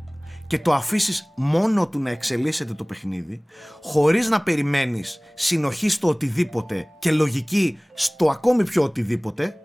και το αφήσεις μόνο του να εξελίσσεται το παιχνίδι χωρίς να περιμένεις συνοχή στο οτιδήποτε και λογική στο ακόμη πιο οτιδήποτε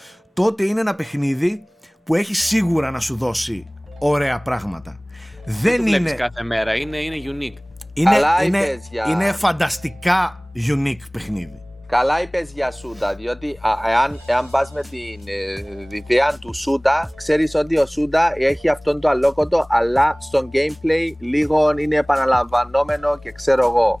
τότε είναι ένα παιχνίδι που έχει σίγουρα να σου δώσει ωραία πράγματα δεν το βλέπεις είναι, κάθε μέρα. Είναι, είναι unique. είναι, Καλά είναι, είπες για- είναι φανταστικά unique παιχνίδι. Καλά είπες για Σούντα, διότι α, εάν, εάν πας με την ε, ιδέα του Σούντα, ξέρεις ότι ο Σούντα έχει αυτόν το αλόκοτο, αλλά στο gameplay λίγο είναι επαναλαμβανόμενο και ξέρω εγώ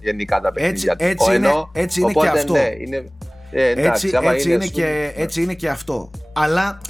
γενικά τα παιχνίδια του. έτσι Ο είναι- ενώ- έτσι είναι και οπότε, αυτό. Ναι, είναι, ε, εντάξει, έτσι, άμα έτσι, είναι Σούντα, και, ναι. έτσι είναι και αυτό. Αλλά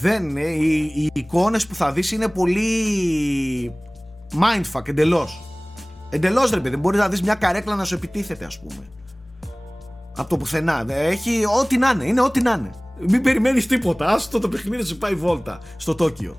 δεν είναι. Οι, οι εικόνες που θα δεις είναι πολύ mindfuck εντελώς. Εντελώς ρε παιδί, μπορείς να δεις μια καρέκλα να σου επιτίθεται ας πούμε. Από το πουθενά. Έχει ό,τι να είναι, είναι ό,τι να είναι. Μην περιμένεις τίποτα, άστο το παιχνίδι σου πάει βόλτα στο Τόκιο.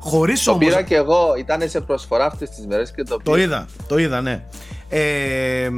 Χωρίς Το όμως... πήρα και εγώ, ήταν σε προσφορά αυτές τις μέρες και το Το πήρα. είδα, το είδα, ναι. Ε,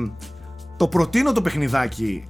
το προτείνω το παιχνιδάκι,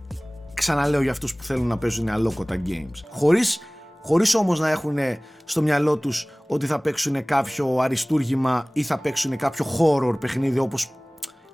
ξαναλέω για αυτούς που θέλουν να παίζουν αλόκοτα games. Χωρίς, χωρίς όμως να έχουν στο μυαλό τους ότι θα παίξουν κάποιο αριστούργημα ή θα παίξουν κάποιο horror παιχνίδι όπως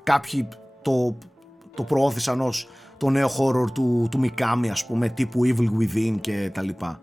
κάποιοι το, το προώθησαν ως το νέο horror του, του Mikami ας πούμε τύπου Evil Within και τα λοιπά.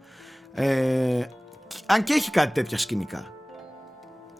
Ε, αν και έχει κάτι τέτοια σκηνικά.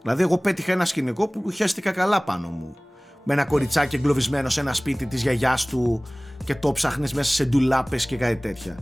Δηλαδή, εγώ πέτυχα ένα σκηνικό που χαίστηκα καλά πάνω μου. Με ένα κοριτσάκι εγκλωβισμένο σε ένα σπίτι της γιαγιάς του και το ψάχνεις μέσα σε ντουλάπες και κάτι τέτοια.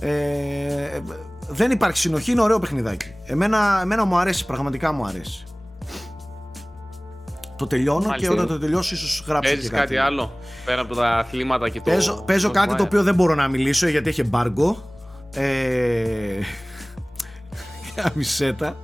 Ε, δεν υπάρχει συνοχή, είναι ωραίο παιχνιδάκι. Εμένα, εμένα μου αρέσει, πραγματικά μου αρέσει. Το τελειώνω Μάλιστα. και όταν το τελειώσω ίσως γράψω Παίζεις και κάτι. κάτι άλλο πέρα από τα αθλήματα και το. Παίζω, παίζω το κάτι το Fire. οποίο δεν μπορώ να μιλήσω γιατί έχει embargo. Ε, Αμισέτα.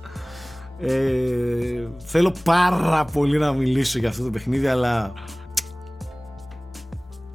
Ε, θέλω πάρα πολύ να μιλήσω για αυτό το παιχνίδι, αλλά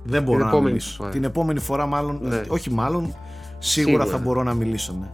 δεν μπορώ Την να επόμενη μιλήσω. φορά. Την επόμενη φορά, μάλλον. Ναι. ε, όχι, μάλλον. Σίγουρα, Σίγουρα. θα μπορώ να μιλήσω, ναι.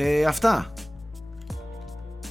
Ε, αυτά.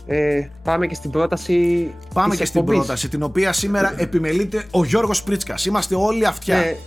Ε, πάμε και στην πρόταση. Πάμε της και στην εκπομπής. πρόταση, την οποία σήμερα επιμελείται ο Γιώργος Πρίτσκας. Είμαστε όλοι αυτιά. Ε,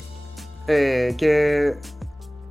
ε, και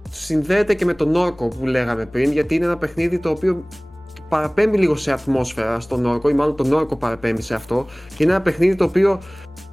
συνδέεται και με τον όρκο που λέγαμε πριν, γιατί είναι ένα παιχνίδι το οποίο παραπέμπει λίγο σε ατμόσφαιρα στον όρκο, ή μάλλον τον όρκο παραπέμπει σε αυτό. Και είναι ένα παιχνίδι το οποίο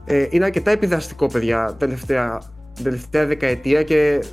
ε, είναι αρκετά επιδραστικό, παιδιά, τελευταία, τελευταία δεκαετία και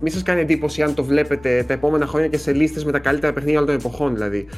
μη σας κάνει εντύπωση αν το βλέπετε τα επόμενα χρόνια και σε λίστες με τα καλύτερα παιχνίδια όλων των εποχών δηλαδή.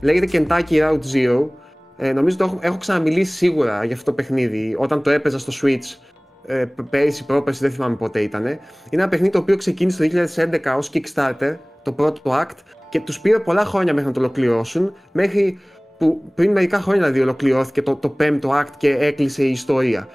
Λέγεται Kentucky Route Zero. Ε, νομίζω το έχω, έχω ξαναμιλήσει σίγουρα για αυτό το παιχνίδι όταν το έπαιζα στο Switch ε, π- πέρυσι, πρόπερσι, δεν θυμάμαι πότε ήταν. Είναι ένα παιχνίδι το οποίο ξεκίνησε το 2011 ως Kickstarter, το πρώτο act, και τους πήρε πολλά χρόνια μέχρι να το ολοκληρώσουν, μέχρι που πριν μερικά χρόνια δηλαδή ολοκληρώθηκε το, το πέμπτο act και έκλεισε η ιστορία.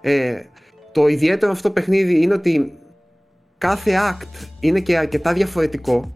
Ε, το ιδιαίτερο αυτό παιχνίδι είναι ότι κάθε act είναι και αρκετά διαφορετικό.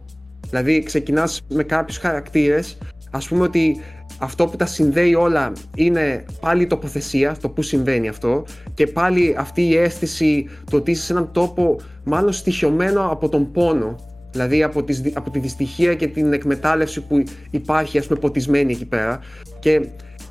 Δηλαδή ξεκινάς με κάποιους χαρακτήρες, ας πούμε ότι αυτό που τα συνδέει όλα είναι πάλι η τοποθεσία, το που συμβαίνει αυτό και πάλι αυτή η αίσθηση το ότι είσαι σε έναν τόπο μάλλον στοιχειωμένο από τον πόνο. Δηλαδή από, τις, από τη δυστυχία και την εκμετάλλευση που υπάρχει ας πούμε ποτισμένη εκεί πέρα. Και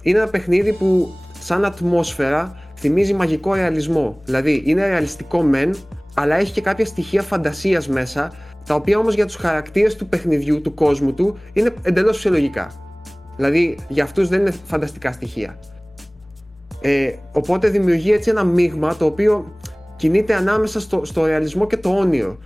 είναι ένα παιχνίδι που σαν ατμόσφαιρα θυμίζει μαγικό ρεαλισμό. Δηλαδή είναι ρεαλιστικό μεν αλλά έχει και κάποια στοιχεία φαντασίας μέσα τα οποία όμως για τους χαρακτήρες του παιχνιδιού, του κόσμου του είναι εντελώς φυσιολογικά Δηλαδή για αυτούς δεν είναι φανταστικά στοιχεία. Ε, οπότε δημιουργεί έτσι ένα μείγμα το οποίο κινείται ανάμεσα στο, στο ρεαλισμό και το όνειρο.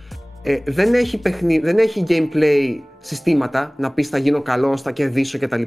Ε, δεν, έχει παιχνί, δεν έχει gameplay συστήματα να πεις θα γίνω καλός, θα κερδίσω κτλ.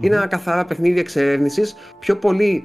Είναι ένα καθαρά παιχνίδι εξερεύνησης. Πιο πολύ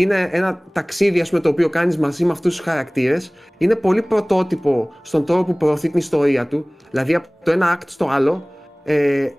είναι ένα ταξίδι ας πούμε, το οποίο κάνεις μαζί με αυτούς τους χαρακτήρες. Είναι πολύ πρωτότυπο στον τρόπο που προωθεί την ιστορία του. Δηλαδή από το ένα act στο άλλο ε, ε,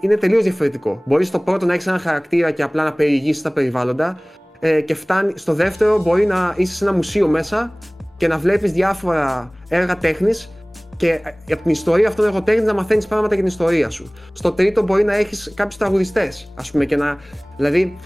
είναι τελείως διαφορετικό. Μπορείς στο πρώτο να έχεις ένα χαρακτήρα και απλά να περιηγήσεις τα περιβάλλοντα ε, και φτάνει στο δεύτερο μπορεί να είσαι σε ένα μουσείο μέσα και να βλέπεις διάφορα έργα τέχνης και ε, από την ιστορία αυτών των εργοτέχνης να μαθαίνεις πράγματα για την ιστορία σου. Στο τρίτο μπορεί να έχεις κάποιους τραγουδιστές, ας πούμε, και να... Δηλαδή,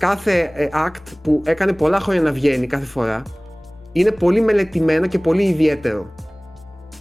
κάθε ε, act που έκανε πολλά χρόνια να βγαίνει κάθε φορά είναι πολύ μελετημένο και πολύ ιδιαίτερο.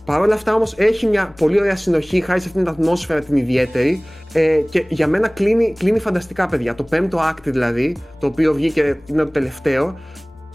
Παρ' όλα αυτά όμως έχει μια πολύ ωραία συνοχή χάρη σε αυτήν την ατμόσφαιρα την ιδιαίτερη ε, και για μένα κλείνει, κλείνει φανταστικά παιδιά. Το πέμπτο act δηλαδή, το οποίο βγήκε είναι το τελευταίο,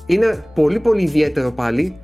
είναι πολύ πολύ ιδιαίτερο πάλι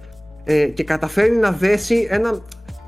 ε, και καταφέρνει να δέσει ένα,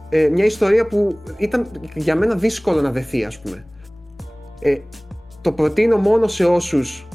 ε, μια ιστορία που ήταν για μένα δύσκολο να δεθεί ας πούμε. Ε, το προτείνω μόνο σε όσους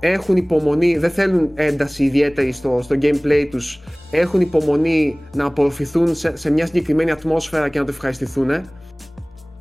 έχουν υπομονή, δεν θέλουν ένταση ιδιαίτερη στο, στο gameplay τους, έχουν υπομονή να απορροφηθούν σε, σε μια συγκεκριμένη ατμόσφαιρα και να το ευχαριστηθούν.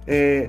Ε,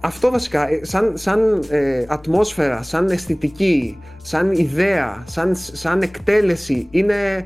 αυτό βασικά, ε, σαν, σαν ε, ατμόσφαιρα, σαν αισθητική, σαν ιδέα, σαν, σαν εκτέλεση, είναι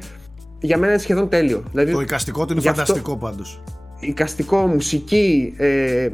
για μένα είναι σχεδόν τέλειο. Δηλαδή, το εικαστικό του είναι φανταστικό αυτό, πάντως. Εικαστικό, μουσική, ε,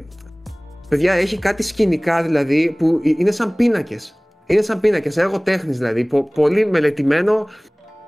παιδιά έχει κάτι σκηνικά δηλαδή που είναι σαν πίνακες. Είναι σαν πίνακες, έργο τέχνης δηλαδή, πολύ μελετημένο,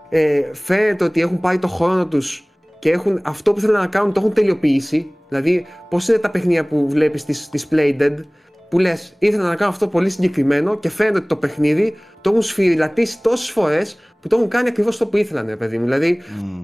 ε, φαίνεται ότι έχουν πάει το χρόνο τους και έχουν αυτό που θέλουν να κάνουν το έχουν τελειοποιήσει. Δηλαδή, πώς είναι τα παιχνίδια που βλέπεις τη Playdead, που λες, ήθελα να κάνω αυτό πολύ συγκεκριμένο και φαίνεται ότι το παιχνίδι το έχουν σφυριλατήσει τόσες φορές που το έχουν κάνει ακριβώς το που ήθελαν, παιδί μου. Δηλαδή,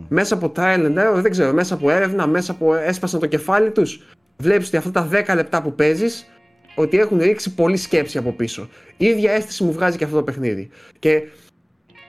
μέσα από trial and error, δεν ξέρω, μέσα από έρευνα, μέσα από έσπασαν το κεφάλι τους, βλέπεις ότι αυτά τα 10 λεπτά που παίζεις, ότι έχουν ρίξει πολύ σκέψη από πίσω. Η ίδια αίσθηση μου βγάζει και αυτό το παιχνίδι. Και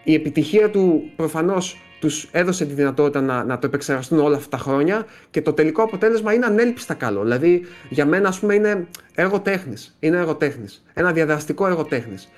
η επιτυχία του προφανώς τους έδωσε τη δυνατότητα να, να το επεξεργαστούν όλα αυτά τα χρόνια και το τελικό αποτέλεσμα είναι ανέλπιστα καλό. Δηλαδή για μένα ας πούμε είναι έργο τέχνης, είναι έργο τέχνης, ένα διαδραστικό έργο τέχνης.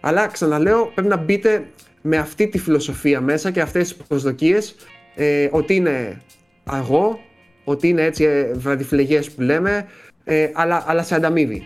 Αλλά ξαναλέω πρέπει να μπείτε με αυτή τη φιλοσοφία μέσα και αυτές τις προσδοκίες ε, ότι είναι αργό, ότι είναι έτσι ε, βραδιφλεγές που λέμε, ε, αλλά, αλλά σε ανταμείβει.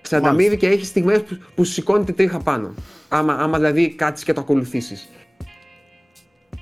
Σε ανταμείβει και έχεις στιγμές που, που σηκώνει τη τρίχα πάνω. Άμα, άμα δηλαδή κάτσεις και το ακολουθήσεις.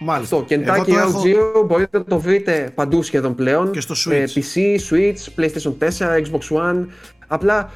Μάλιστα. Αυτό. Kentucky Road έχω... Zero μπορείτε να το βρείτε παντού σχεδόν πλέον. Και στο Switch. PC, Switch, PlayStation 4, Xbox One. Απλά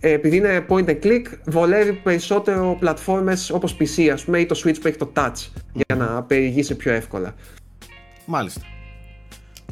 ε, επειδή είναι point and click, βολεύει περισσότερο πλατφόρμες όπως PC ας πούμε ή το Switch που έχει το Touch για να περιηγήσει πιο εύκολα. Μάλιστα.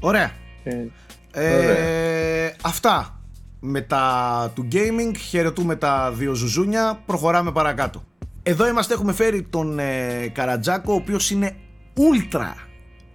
Ωραία. Ε, ε, αυτά με τα του gaming. Χαιρετούμε τα δύο ζουζούνια. Προχωράμε παρακάτω. Εδώ είμαστε, έχουμε φέρει τον ε, Καρατζάκο, ο οποίος είναι ούλτρα,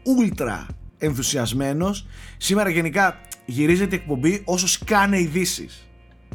ούλτρα ενθουσιασμένος. Σήμερα γενικά γυρίζεται η εκπομπή όσο σκάνε ειδήσεις.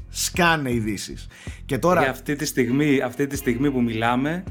Σκάνε ειδήσεις. Και τώρα... Για αυτή τη, στιγμή, αυτή τη στιγμή που μιλάμε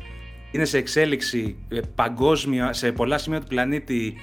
είναι σε εξέλιξη ε, παγκόσμια, σε πολλά σημεία του πλανήτη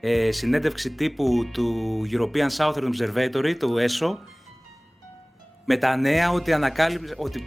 ε, συνέντευξη τύπου του European Southern Observatory, του ESO, με τα νέα ότι ανακάλυψε ότι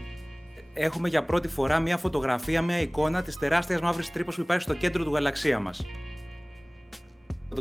έχουμε για πρώτη φορά μια φωτογραφία, μια εικόνα της τεράστιας μαύρης τρύπας που υπάρχει στο κέντρο του γαλαξία μας.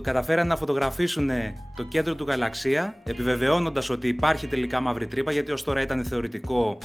Καταφέραν να φωτογραφίσουν το κέντρο του γαλαξία, επιβεβαιώνοντας ότι υπάρχει τελικά μαύρη τρύπα, γιατί ως τώρα ήταν θεωρητικό.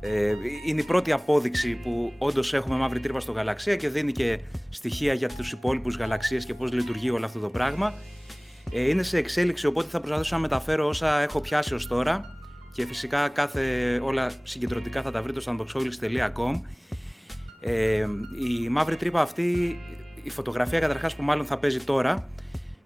Ε, είναι η πρώτη απόδειξη που όντως έχουμε μαύρη τρύπα στο γαλαξία και δίνει και στοιχεία για τους υπόλοιπους γαλαξίες και πώς λειτουργεί όλο αυτό το πράγμα. Ε, είναι σε εξέλιξη, οπότε θα προσπαθήσω να μεταφέρω όσα έχω πιάσει ως τώρα και φυσικά κάθε, όλα συγκεντρωτικά θα τα βρείτε στο unboxolis.com ε, η μαύρη τρύπα αυτή, η φωτογραφία καταρχάς που μάλλον θα παίζει τώρα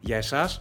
για εσάς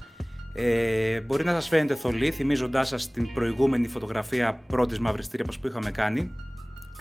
ε, μπορεί να σας φαίνεται θολή, θυμίζοντάς σας την προηγούμενη φωτογραφία πρώτης μαύρης τρύπας που είχαμε κάνει.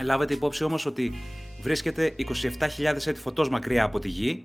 Λάβετε υπόψη όμως ότι βρίσκεται 27.000 έτη φωτός μακριά από τη γη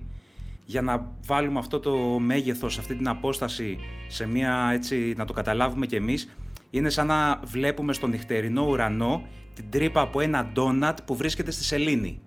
για να βάλουμε αυτό το μέγεθος, αυτή την απόσταση σε μια έτσι να το καταλάβουμε κι εμείς είναι σαν να βλέπουμε στο νυχτερινό ουρανό την τρύπα από ένα ντόνατ που βρίσκεται στη σελήνη.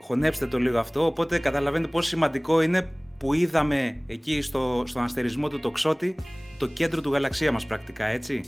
Χωνέψτε το λίγο αυτό, οπότε καταλαβαίνετε πόσο σημαντικό είναι που είδαμε εκεί στο, στον αστερισμό του τοξότη το κέντρο του γαλαξία μας πρακτικά, έτσι.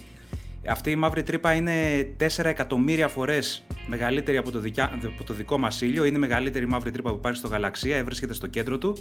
Αυτή η μαύρη τρύπα είναι 4 εκατομμύρια φορές μεγαλύτερη από το, δικιά, από το δικό μας ήλιο. Είναι η μεγαλύτερη μαύρη τρύπα που υπάρχει στο γαλαξία, βρίσκεται στο κέντρο του,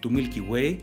του Milky Way.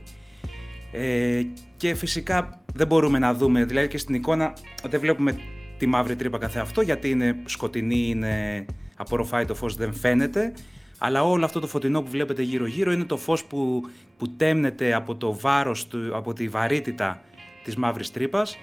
Ε, και φυσικά δεν μπορούμε να δούμε, δηλαδή και στην εικόνα δεν βλέπουμε τη μαύρη τρύπα καθεαυτό γιατί είναι σκοτεινή, είναι απορροφάει το φως, δεν φαίνεται. Αλλά όλο αυτό το φωτεινό που βλέπετε γύρω γύρω είναι το φως που, που τέμνεται από το βάρος, του, από τη βαρύτητα της μαύρης τρύπας.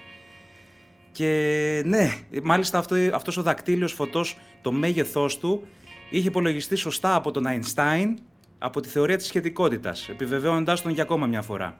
Και ναι, μάλιστα αυτό, αυτός ο δακτύλιος φωτός, το μέγεθός του, είχε υπολογιστεί σωστά από τον Einstein από τη θεωρία της σχετικότητας, επιβεβαιώνοντάς τον για ακόμα μια φορά.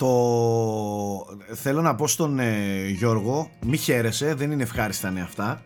Το... Θέλω να πω στον ε, Γιώργο, μη χαίρεσαι, δεν είναι ευχάριστα νέα αυτά.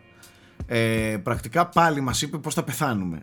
Ε, πρακτικά πάλι μας είπε πώς θα πεθάνουμε.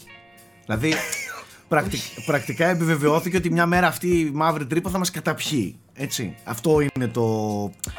Δηλαδή, πρακτικά επιβεβαιώθηκε ότι μια μέρα αυτή η μαύρη τρύπα θα μας καταπιεί. Έτσι, αυτό είναι το...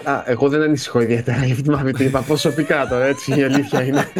Α, εγώ δεν ανησυχώ ιδιαίτερα για τη μαύρη τρύπα, προσωπικά τώρα, έτσι η αλήθεια είναι.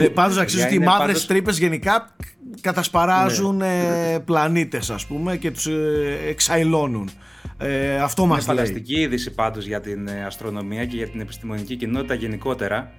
Ε, πάντως αξίζει ότι οι μαύρες πάντως... τρύπες γενικά κατασπαράζουν ναι. ε, πλανήτες ας πούμε και τους ε, εξαϊλώνουν. Ε, αυτό μας Είναι φανταστική είδηση πάντως για την ε, αστρονομία και για την επιστημονική κοινότητα γενικότερα.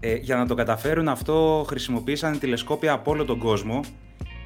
Ε, για να το καταφέρουν αυτό χρησιμοποίησαν τηλεσκόπια από όλο τον κόσμο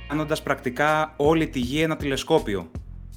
κάνοντας πρακτικά όλη τη γη ένα τηλεσκόπιο.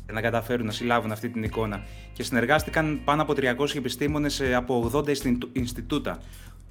για να καταφέρουν να συλλάβουν αυτή την εικόνα. Και συνεργάστηκαν πάνω από 300 επιστήμονες ε, από 80 Ινστιτου- Ινστιτούτα.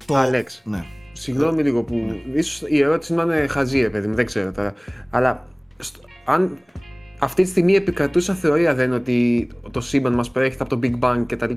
Το... Άλεξ. Ναι. Συγγνώμη λίγο που. ίσως η ερώτηση να είναι χαζή, ρε παιδί μου, δεν ξέρω τώρα. Αλλά στο- αν αυτή τη στιγμή επικρατούσα θεωρία δεν είναι ότι το σύμπαν μας προέρχεται από το Big Bang κτλ.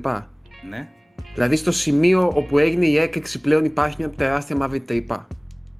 Ναι. Δηλαδή στο σημείο όπου έγινε η έκρηξη πλέον υπάρχει μια τεράστια μαύρη τρύπα.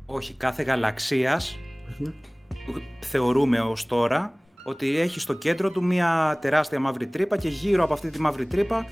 Όχι, κάθε γαλαξίας θεωρούμε ως τώρα ότι έχει στο κέντρο του μια τεράστια μαύρη τρύπα και γύρω από αυτή τη μαύρη τρύπα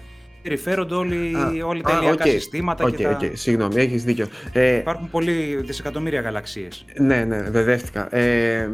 περιφέρονται όλοι, Α, όλοι τα α, ηλιακά οκ. συστήματα Οκ, και τα... οκ, συγγνώμη, έχεις δίκιο. Ε, Υπάρχουν πολλοί δισεκατομμύρια γαλαξίες. ναι, ναι, μπερδεύτηκα. Ε,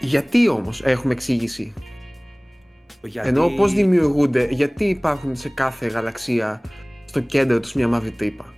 γιατί όμως έχουμε εξήγηση; Γιατί... Ενώ πώς δημιουργούνται, γιατί υπάρχουν σε κάθε γαλαξία στο κέντρο τους μια μαύρη τρύπα;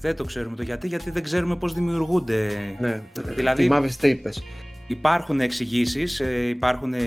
Δεν το ξέρουμε το γιατί, γιατί δεν ξέρουμε πώς δημιουργούνται. Ναι, Δηλαδή- οι μαύρες τρύπες. Υπάρχουν εξηγήσεις, υπάρχουν ε, ε,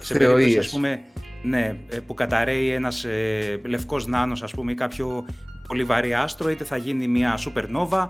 σε Θεωρίες. περίπτωση ας πούμε, ναι, ε, που καταραίει ένας ε, λευκός νάνος ας πούμε, ή κάποιο πολύ βαρύ άστρο, είτε θα γίνει μια supernova,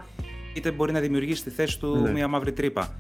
είτε μπορεί να δημιουργήσει στη θέση του Ναι. μια μαύρη τρύπα.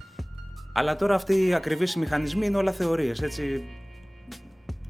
Αλλά τώρα αυτοί οι ακριβείς οι μηχανισμοί είναι όλα θεωρίες, έτσι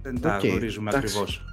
δεν τα Οκ, γνωρίζουμε εντάξει. ακριβώς.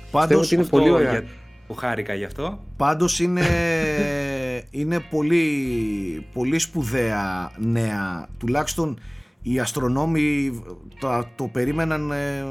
Πιστεύω Πάντως, ότι είναι Αυτό πολύ ωραία. για- που χάρηκα γι' αυτό. πάντως είναι, είναι πολύ, πολύ σπουδαία νέα. Τουλάχιστον οι αστρονόμοι το, το περίμεναν ε,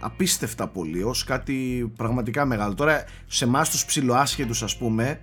απίστευτα πολύ ως κάτι πραγματικά μεγάλο. Τώρα σε εμάς τους ψιλοάσχετους ας πούμε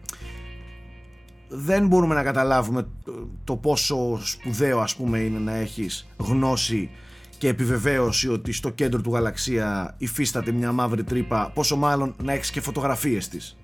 δεν μπορούμε να καταλάβουμε το- το πόσο σπουδαίο ας πούμε είναι να έχεις γνώση και επιβεβαίωση ότι στο κέντρο του γαλαξία υφίσταται μια μαύρη τρύπα πόσο μάλλον να έχεις και φωτογραφίες της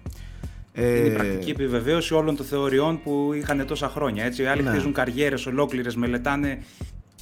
Ε, Είναι η πρακτική επιβεβαίωση όλων των θεωριών που είχαν τόσα χρόνια. Έτσι. Οι άλλοι Ναι. χτίζουν καριέρες ολόκληρες, μελετάνε ε,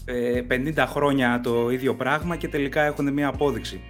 50 χρόνια το ίδιο πράγμα και τελικά έχουν μια απόδειξη.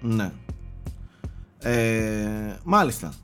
ναι ε, μάλιστα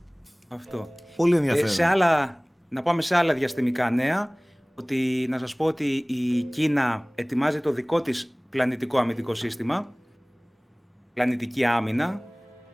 Αυτό. πολύ Ε, ενδιαφέρον σε άλλα, να πάμε σε άλλα διαστημικά νέα, ότι να σας πω ότι η Κίνα ετοιμάζει το δικό της πλανητικό αμυντικό σύστημα, πλανητική άμυνα,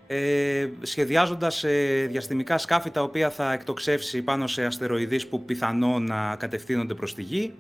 ε, σχεδιάζοντας ε, διαστημικά σκάφη τα οποία θα εκτοξεύσει πάνω σε αστεροειδείς που πιθανόν να κατευθύνονται προς τη Γη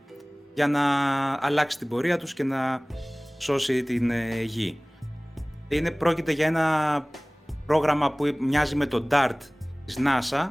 για να αλλάξει την πορεία τους και να σώσει την ε, Γη. Είναι, πρόκειται για ένα πρόγραμμα που μοιάζει με το DART της NASA,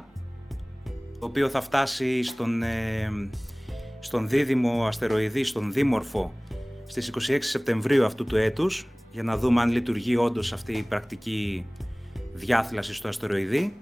το οποίο θα φτάσει στον, ε, στον δίδυμο αστεροειδή, στον δίμορφο, στις 26 Σεπτεμβρίου αυτού του έτους, για να δούμε αν λειτουργεί όντως αυτή η πρακτική διάθλαση στο αστεροειδή.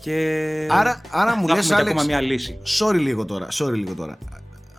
Και Άρα- άρα μου θα λες, έχουμε και Άλεξ, ακόμα μια λύση. Sorry λίγο τώρα, sorry λίγο τώρα.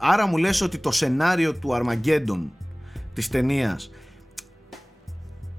Άρα μου λες ότι το σενάριο του Armageddon της ταινίας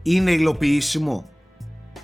είναι υλοποιήσιμο;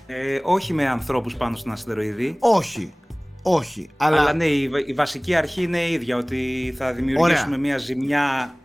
Ε, όχι με ανθρώπους πάνω στον αστεροειδή, Όχι, όχι. Αλλά, αλλά, ναι, η, βα- η βασική αρχή είναι η ίδια, ότι θα δημιουργήσουμε Ωραία. μια ζημιά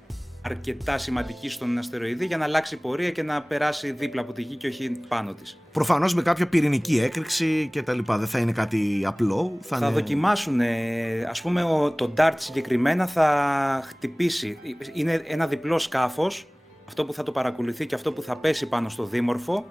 αρκετά σημαντική στον αστεροειδή για να αλλάξει πορεία και να περάσει δίπλα από τη Γη και όχι πάνω της. προφανώς με κάποια πυρηνική έκρηξη και τα λοιπά. Δεν θα είναι κάτι απλό. Θα, Θα είναι... δοκιμάσουν, ε, ας πούμε ο, το DART συγκεκριμένα θα χτυπήσει. Είναι ένα διπλό σκάφος, αυτό που θα το παρακολουθεί και αυτό που θα πέσει πάνω στο δίμορφο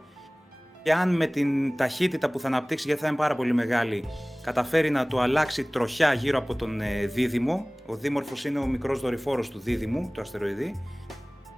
και αν με την ταχύτητα που θα αναπτύξει, γιατί θα είναι πάρα πολύ μεγάλη, καταφέρει να το αλλάξει τροχιά γύρω από τον ε, δίδυμο, ο δίμορφος είναι ο μικρός δορυφόρος του δίδυμου, του αστεροειδή,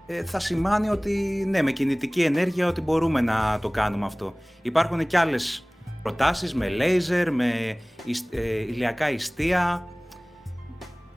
ε, θα σημάνει ότι ναι, με κινητική ενέργεια ότι μπορούμε να το κάνουμε αυτό. Υπάρχουν και άλλες προτάσεις με λέιζερ, με ισ- ε, ηλιακά ιστία.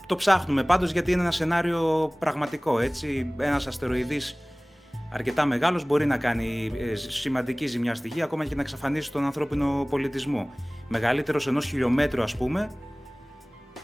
Το ψάχνουμε πάντως γιατί είναι ένα σενάριο πραγματικό, έτσι. Ένας αστεροειδής αρκετά μεγάλος μπορεί να κάνει ε, σημαντική ζημιά στη Γη, ακόμα και να εξαφανίσει τον ανθρώπινο πολιτισμό. Μεγαλύτερος ενός χιλιόμετρου ας πούμε,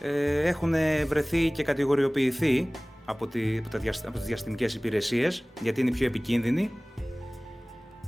ε, έχουν βρεθεί και κατηγοριοποιηθεί από, τη, από, τα διασ- από τις διαστημικές υπηρεσίες, γιατί είναι οι πιο επικίνδυνοι.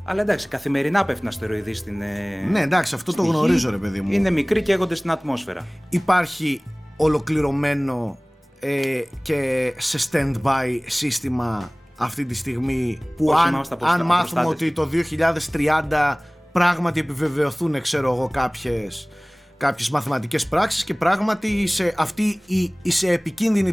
Αλλά εντάξει, καθημερινά πέφτουν αστεροειδή στην. ε, Ναι, εντάξει, αυτό το στη Γη. γνωρίζω, ρε παιδί μου. Είναι μικροί και έγονται στην ατμόσφαιρα. Υπάρχει ολοκληρωμένο ε, και σε stand-by σύστημα αυτή τη στιγμή που Όχι, αν, είμαστε αποστα- αν μάθουμε ότι απροστάτευτοι. το 2030 πράγματι επιβεβαιωθούν ξέρω εγώ κάποιες, κάποιες μαθηματικές πράξεις και πράγματι σε αυτή η, η σε επικίνδυνη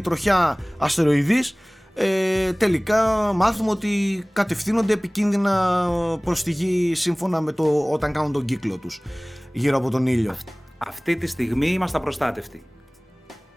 τροχιά αστεροειδής ε, τελικά μάθουμε ότι κατευθύνονται επικίνδυνα προς τη γη σύμφωνα με το όταν κάνουν τον κύκλο τους γύρω από τον ήλιο. Αυτή τη στιγμή είμαστε απροστάτευτοι.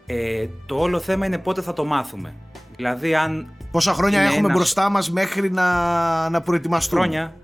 Ε, το όλο θέμα είναι πότε θα το μάθουμε. Δηλαδή, αν Πόσα χρόνια Είναι έχουμε ένας- μπροστά μας μέχρι να, να προετοιμαστούμε; χρόνια.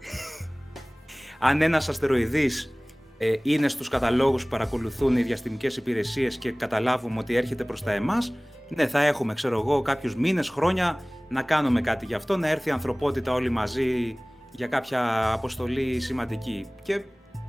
Αν ένας αστεροειδής ε, είναι στους καταλόγους που παρακολουθούν οι διαστημικές υπηρεσίες και καταλάβουμε ότι έρχεται προς τα εμάς, ναι, θα έχουμε, ξέρω εγώ, κάποιους μήνες, χρόνια να κάνουμε κάτι γι' αυτό, να έρθει η ανθρωπότητα όλοι μαζί για κάποια αποστολή σημαντική και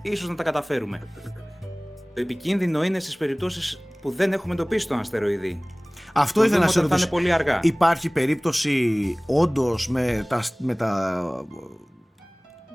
ίσως να τα καταφέρουμε. Το επικίνδυνο είναι στις περιπτώσεις που δεν έχουμε εντοπίσει τον αστεροειδή. Αυτό Το ήθελα να δούμε σε όταν θα ρωτήσω. είναι πολύ αργά. Υπάρχει περίπτωση όντως με τα, με τα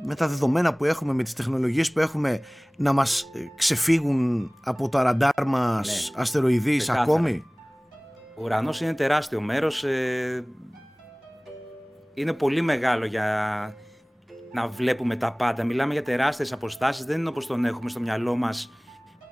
με τα δεδομένα που έχουμε, με τις τεχνολογίες που έχουμε να μας ε, ξεφύγουν από τα ραντάρ μας Ναι. αστεροειδείς Ξεκάθαρα. ακόμη; Ο ουρανός είναι τεράστιο μέρος, ε, είναι πολύ μεγάλο για να βλέπουμε τα πάντα. Μιλάμε για τεράστιες αποστάσεις, δεν είναι όπως τον έχουμε στο μυαλό μας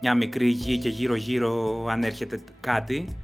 μια μικρή γη και γύρω-γύρω αν έρχεται κάτι.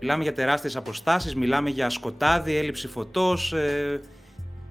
Μιλάμε για τεράστιες αποστάσεις, μιλάμε για σκοτάδι, έλλειψη φωτός. Ε,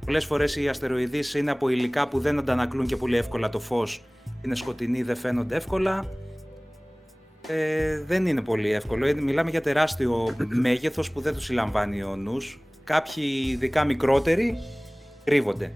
πολλές φορές οι αστεροειδείς είναι από υλικά που δεν αντανακλούν και πολύ εύκολα το φως. Είναι σκοτεινοί, δεν φαίνονται εύκολα. Ε, δεν είναι πολύ εύκολο. Ε, Μιλάμε για τεράστιο μέγεθος που δεν το συλλαμβάνει ο νους. Κάποιοι, ειδικά μικρότεροι, κρύβονται.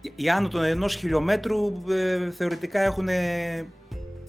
Οι- Οι άνω των ενός χιλιόμετρου ε, θεωρητικά έχουν ε,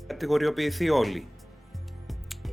κατηγοριοποιηθεί όλοι.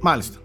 Μάλιστα.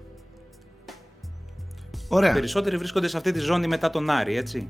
Ωραία. Περισσότεροι βρίσκονται σε αυτή τη ζώνη μετά τον Άρη, έτσι.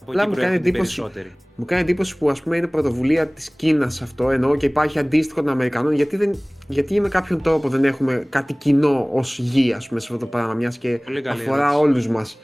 Από Απλά εκεί μου κάνει προέρχονται οι εντύπωση- περισσότεροι. Μου κάνει εντύπωση που ας πούμε είναι πρωτοβουλία της Κίνας αυτό εννοώ και υπάρχει αντίστοιχο των Αμερικανών γιατί, δεν, γιατί με κάποιον τρόπο δεν έχουμε κάτι κοινό ως γη ας πούμε σε αυτό το πράγμα μιας και Πολύ καλή αφορά ερώτηση. όλους μας.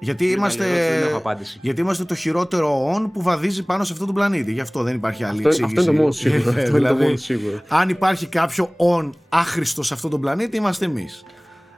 Γιατί Πολύ είμαστε, καλή ερώτηση, δεν έχω απάντηση. γιατί είμαστε το χειρότερο όν που βαδίζει πάνω σε αυτό το πλανήτη. Γι' αυτό δεν υπάρχει άλλη Αυτό, αυτό εξήγηση. είναι το μόνο σίγουρο. Ε, αυτό είναι το δηλαδή, μόνο σίγουρο. αν υπάρχει κάποιο όν άχρηστο σε αυτό το πλανήτη, είμαστε εμείς.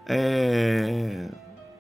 Ε,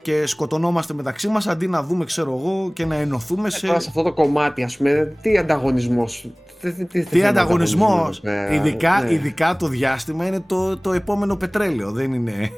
και σκοτωνόμαστε μεταξύ μας αντί να δούμε, ξέρω εγώ, και να ενωθούμε σε... Τώρα σε αυτό το κομμάτι ας πούμε τι ανταγωνισμός. Τι, τι, τι, Τι θέμα ανταγωνισμός, ανταγωνισμού εδώ πέρα, ειδικά, ναι. ειδικά το διάστημα είναι το, το επόμενο πετρέλαιο, δεν είναι.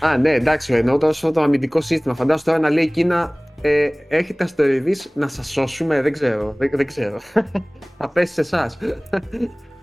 Α, ναι, εντάξει, εννοώ τώρα σε αυτό το αμυντικό σύστημα. Φαντάζομαι τώρα να λέει η Κίνα, ε, έχετε αστεροειδείς να σας σώσουμε, δεν ξέρω, δεν, δεν ξέρω. Θα πέσει σε εσάς.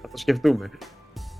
Θα το σκεφτούμε.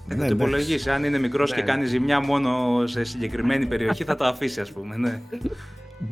Ναι, το ναι. υπολογίσει. Αν είναι μικρός Ναι, και ναι. κάνει ζημιά μόνο σε συγκεκριμένη περιοχή, θα το αφήσει, ας πούμε. Ναι.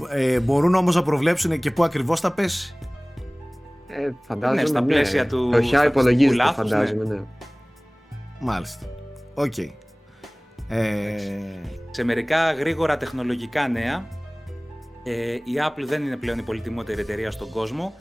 Ε, μπορούν όμως να προβλέψουν και πού ακριβώς θα πέσει. Ε, φαντάζομαι, Ναι, στα πλαίσια του Τροχιά στατιστικού υπολογίζεται, λάθους, φαντάζομαι, ναι. Μάλιστα. Οκ. Ε, Σε μερικά γρήγορα τεχνολογικά νέα, ε, η Apple δεν είναι πλέον η πολυτιμότερη εταιρεία στον κόσμο.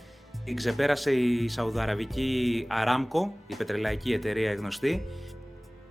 Την ξεπέρασε η Σαουδαραβική Aramco, η πετρελαϊκή εταιρεία γνωστή.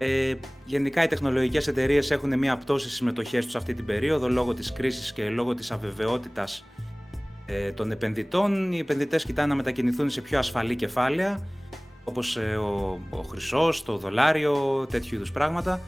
Ε, γενικά οι τεχνολογικές εταιρείες έχουν μια πτώση στις συμμετοχές τους αυτή την περίοδο λόγω της κρίσης και λόγω της αβεβαιότητας ε, των επενδυτών. Οι επενδυτές κοιτάνε να μετακινηθούν σε πιο ασφαλή κεφάλαια όπως ε, ο, ο χρυσός, το δολάριο, τέτοιου είδους πράγματα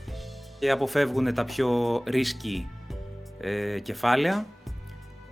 και αποφεύγουν τα πιο risky ε, κεφάλαια.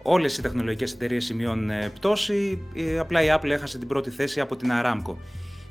Όλες οι τεχνολογικές εταιρείες σημειώνουν ε, πτώση, ε, απλά η Apple έχασε την πρώτη θέση από την Aramco.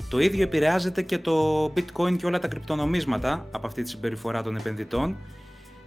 Το ίδιο επηρεάζεται και το bitcoin και όλα τα κρυπτονομίσματα από αυτή τη συμπεριφορά των επενδυτών,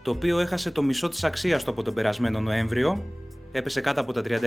το οποίο έχασε το μισό της αξίας του από τον περασμένο Νοέμβριο, έπεσε κάτω από τα 31.000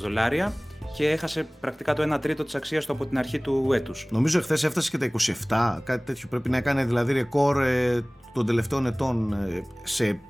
δολάρια και έχασε πρακτικά το 1 τρίτο της αξίας του από την αρχή του έτους. νομίζω εχθές έφτασε και τα 27, κάτι τέτοιο πρέπει να έκανε δηλαδή ρεκόρ ε, των τελευταίων ετών ε, σε,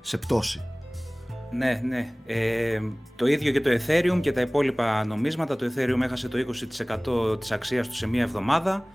σε πτώση. Ναι, ναι. Ε, το ίδιο και το Ethereum και τα υπόλοιπα νομίσματα. Το Ethereum έχασε το 20% της αξίας του σε μία εβδομάδα.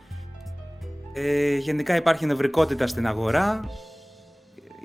Ε, γενικά υπάρχει νευρικότητα στην αγορά.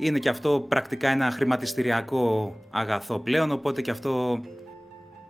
Είναι και αυτό πρακτικά ένα χρηματιστηριακό αγαθό πλέον, οπότε και αυτό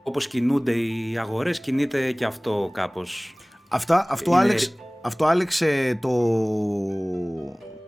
όπως κινούνται οι αγορές, κινείται και αυτό κάπως. Αυτά, αυτό, Είναι- Άλεξ, αυτό Άλεξ ε, το,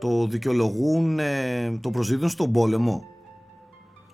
το δικαιολογούν, ε, το προσδίδουν στον πόλεμο;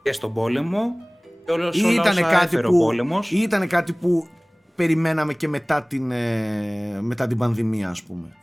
Και στον πόλεμο, και όλα, Ή σε όλα ήταν, όσα κάτι έφερε ο που, πόλεμος. ή ήταν κάτι που περιμέναμε και μετά την, ε, μετά την πανδημία ας πούμε.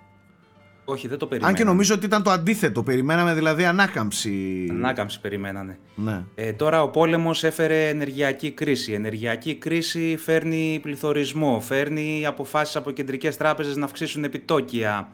Όχι, δεν το Αν περιμέναμε. και νομίζω ότι ήταν το αντίθετο, περιμέναμε δηλαδή ανάκαμψη. Ανάκαμψη περιμένανε. Ναι. Ε, τώρα ο πόλεμος έφερε ενεργειακή κρίση. Ενεργειακή κρίση φέρνει πληθωρισμό, φέρνει αποφάσεις από κεντρικές τράπεζες να αυξήσουν επιτόκια.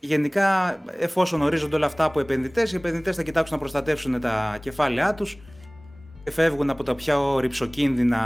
Γενικά, εφόσον ορίζονται όλα αυτά από επενδυτές, οι επενδυτές θα κοιτάξουν να προστατεύσουν τα κεφάλαιά τους και φεύγουν από τα πιο ρηψοκίνδυνα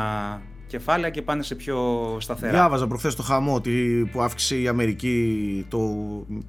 κεφάλαια και πάνε σε πιο σταθερά. Διάβαζα προχθές το χαμό ότι που αύξησε η Αμερική το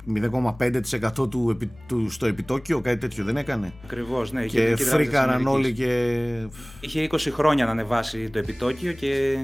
0,5% του, επι- του, στο επιτόκιο, κάτι τέτοιο δεν έκανε. Ακριβώς, ναι. η Και Κεντρική Τράπεζα της φρίκαραν όλοι Αμερικής. και. Είχε 20 χρόνια να ανεβάσει το επιτόκιο και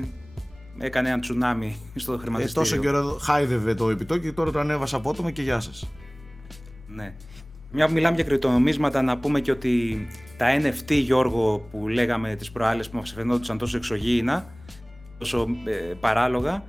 έκανε ένα τσουνάμι στο Ε, χρηματιστήριο. τόσο καιρό χάιδευε το επιτόκιο και τώρα το ανέβασε απότομα και γεια σας. Ναι. Μια που μιλάμε για κρυπτονομίσματα, να πούμε και ότι τα NFT, Γιώργο, που λέγαμε τις προάλλες που μας φαινόντουσαν τόσο εξωγήινα, τόσο ε, παράλογα,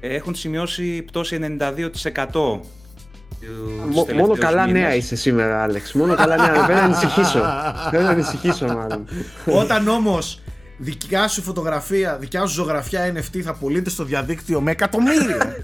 ε, έχουν σημειώσει πτώση 92% του- τους Μο- μόνο τελευταίους καλά μήνες. νέα είσαι σήμερα, Άλεξ. Μόνο καλά νέα. Πρέπει να ανησυχήσω. Πρέπει να ανησυχήσω, μάλλον. Όταν όμως δικιά σου φωτογραφία, δικιά σου ζωγραφιά NFT θα πωλείται στο διαδίκτυο με εκατομμύρια.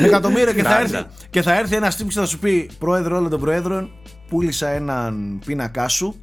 με εκατομμύρια και θα, Πάντα. έρθει, και θα έρθει ένας τύπος και θα σου πει: Πρόεδρε όλων των Προέδρων, πούλησα έναν πίνακά σου.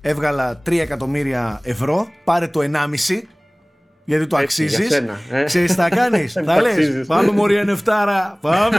Έβγαλα 3 εκατομμύρια ευρώ. Πάρε το 1,5 γιατί το Έτσι, για αξίζει. σένα, ε. Ξέρεις τι θα κάνεις. Το θα λες: αξίζεις. Πάμε μωρή ανεφτάρα. Πάμε.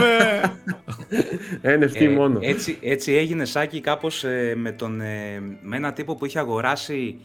NFT Ε, μόνο. έτσι, έτσι έγινε Σάκη κάπως ε, με, τον, ε, με ένα τύπο που είχε αγοράσει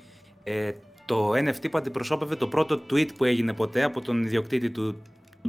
ε, το NFT που αντιπροσώπευε το πρώτο tweet που έγινε ποτέ από τον ιδιοκτήτη του,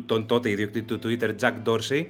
τον τότε ιδιοκτήτη του Twitter, Jack Dorsey.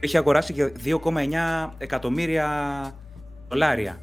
Είχε αγοράσει για 2,9 εκατομμύρια δολάρια.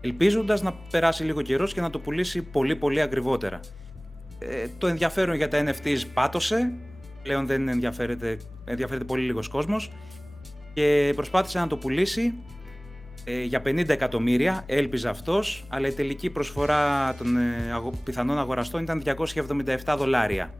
Ελπίζοντας να περάσει λίγο καιρός και να το πουλήσει πολύ πολύ ακριβότερα. Ε, το ενδιαφέρον για τα NFTs πάτωσε, πλέον δεν ενδιαφέρεται, ενδιαφέρεται πολύ λίγος κόσμος και προσπάθησε να το πουλήσει ε, για 50 εκατομμύρια, έλπιζε αυτός, αλλά η τελική προσφορά των ε, αγο- πιθανών αγοραστών ήταν 277 δολάρια.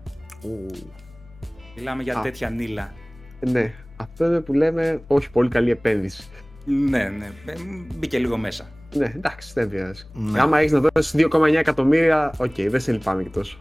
Μιλάμε για Α. τέτοια νίλα. Ναι. Αυτό είναι που λέμε όχι πολύ καλή επένδυση. Ναι, ναι, ε, μπήκε λίγο μέσα. Ναι, εντάξει, δεν πειράζει. Ναι. Άμα έχεις να δώσεις 2,9 εκατομμύρια, οκ, δεν σε λυπάμαι και τόσο.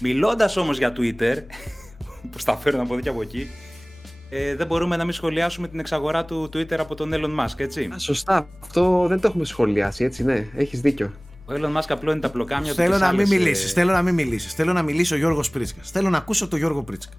Μιλώντας όμως για Twitter, που τα φέρνω από εδώ και από εκεί, ε, δεν μπορούμε να μην σχολιάσουμε την εξαγορά του Twitter από τον Elon Musk, έτσι. Α, σωστά. Αυτό δεν το έχουμε σχολιάσει, έτσι, ναι. Έχεις δίκιο. Ο Elon Musk απλώνει τα πλοκάμια του Θέλω και να σε μην άλλες, ε, μιλήσεις. Θέλω να μην μιλήσεις. Θέλω να μιλήσει ο Γιώργος Πρίτσκα. Θέλω να ακούσω τον Γιώργο Πρίτσκα.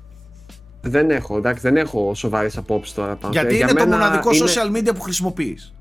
Δεν έχω, εντάξει, δεν έχω σοβαρές απόψεις τώρα πάνω. Γιατί Για είναι το μένα μοναδικό είναι- social media που χρησιμοποιείς.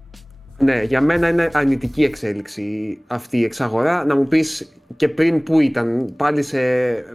Ναι, για μένα είναι αρνητική εξέλιξη αυτή η εξαγορά. Να μου πεις και πριν που ήταν, πάλι σε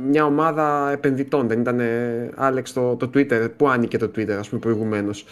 μια ομάδα επενδυτών. Δεν ήταν, Άλεξ, το, το Twitter. Πού άνοιγε το Twitter, ας πούμε, προηγουμένως.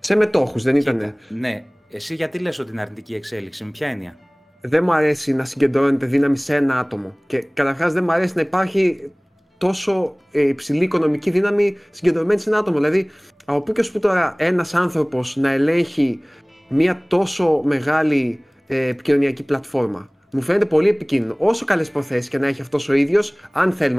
Σε μετόχους, δεν ήταν. Ναι. Εσύ γιατί λες ότι είναι αρνητική εξέλιξη, με ποια έννοια; Δεν μου αρέσει να συγκεντρώνεται δύναμη σε ένα άτομο. Και καταρχάς δεν μου αρέσει να υπάρχει τόσο ε, υψηλή οικονομική δύναμη συγκεντρωμένη σε ένα άτομο. Δηλαδή, από πού και ως πού τώρα ένας άνθρωπος να ελέγχει μια τόσο μεγάλη ε, επικοινωνιακή πλατφόρμα. Μου φαίνεται πολύ επικίνδυνο. Όσο καλές προθέσεις και να έχει αυτός ο ίδιος, αν θέλουμε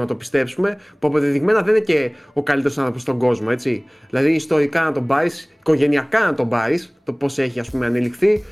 να το πιστέψουμε, που αποδεδειγμένα δεν είναι και ο καλύτερος άνθρωπος στον κόσμο, έτσι. Δηλαδή, ιστορικά να τον πάρεις, οικογενειακά να τον πάρεις, το πώς έχει ας πούμε ανελιχθεί,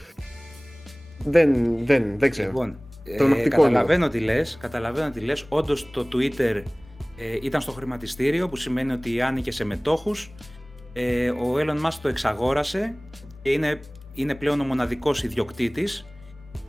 δεν, δεν, δεν ξέρω. Λοιπόν, ε, Τρομακτικό καταλαβαίνω τι λες, καταλαβαίνω τι λες. Όντως το Twitter ε, ήταν στο χρηματιστήριο, που σημαίνει ότι άνοιγε σε μετόχους. Ε, ο Elon Musk το εξαγόρασε και είναι, είναι πλέον ο μοναδικός ιδιοκτήτης.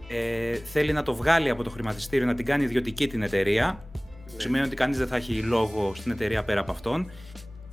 Ε, θέλει να το βγάλει από το χρηματιστήριο, να την κάνει ιδιωτική την εταιρεία. Που σημαίνει ότι κανείς δεν θα έχει λόγο στην εταιρεία πέρα από αυτόν.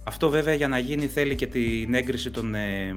Αυτό βέβαια για να γίνει θέλει και την έγκριση των, ε,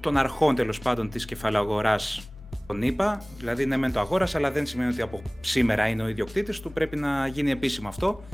των αρχών τέλος πάντων της κεφαλαγοράς τον είπα, δηλαδή ναι μεν το αγόρασε αλλά δεν σημαίνει ότι από σήμερα είναι ο ιδιοκτήτης του, πρέπει να γίνει επίσημο αυτό.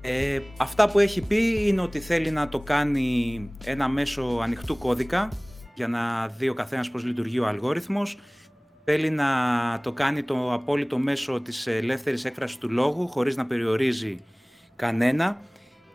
Ε, αυτά που έχει πει είναι ότι θέλει να το κάνει ένα μέσο ανοιχτού κώδικα για να δει ο καθένας πώς λειτουργεί ο αλγόριθμος. Θέλει να το κάνει το απόλυτο μέσο της ελεύθερης έκφρασης του λόγου χωρίς να περιορίζει κανένα.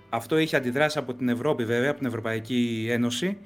Αυτό είχε αντιδράσει από την Ευρώπη βέβαια, από την Ευρωπαϊκή Ένωση,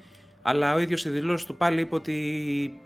αλλά ο ίδιος στη δηλώση του πάλι είπε ότι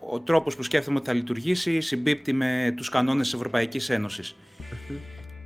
ο τρόπος που σκέφτομαι ότι θα λειτουργήσει συμπίπτει με τους κανόνες της Ευρωπαϊκής Ένωσης.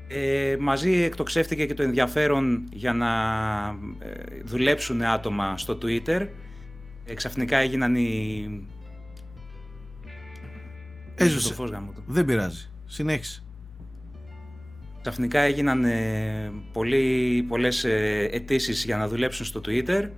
Ε, μαζί εκτοξεύτηκε και το ενδιαφέρον για να ε, δουλέψουν άτομα στο Twitter. Ε, ξαφνικά έγιναν οι... Έζησε. Το φως γάμο του. Δεν πειράζει. Συνέχισε. Ξαφνικά έγιναν ε, πολύ, πολλές ε, αιτήσεις για να δουλέψουν στο Twitter.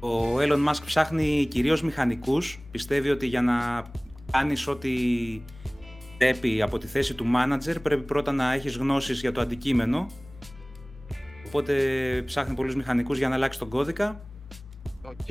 Ο Elon Musk ψάχνει κυρίως μηχανικούς. Πιστεύει ότι για να κάνεις ό,τι πρέπει από τη θέση του manager πρέπει πρώτα να έχεις γνώσεις για το αντικείμενο. Οπότε ψάχνει πολλούς μηχανικούς για να αλλάξει τον κώδικα. Οκ.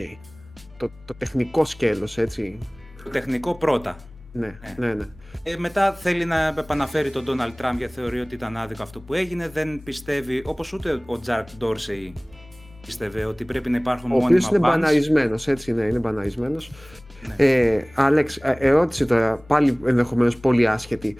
Το, το τεχνικό σκέλος, έτσι. Το τεχνικό πρώτα. Ναι, ναι, ναι. Ε, μετά θέλει να επαναφέρει τον Ντόναλτ Τραμπ γιατί θεωρεί ότι ήταν άδικο αυτό που έγινε. Δεν πιστεύει, όπως ούτε ο Τζακ Ντόρσεϊ πιστεύει, ότι πρέπει να υπάρχουν Ο μόνιμα οποίος είναι bans. μπαναρισμένος, έτσι ναι, είναι μπαναρισμένος. Ναι. Ε, Άλεξ, ε, ερώτηση τώρα, πάλι ενδεχομένως πολύ άσχετη.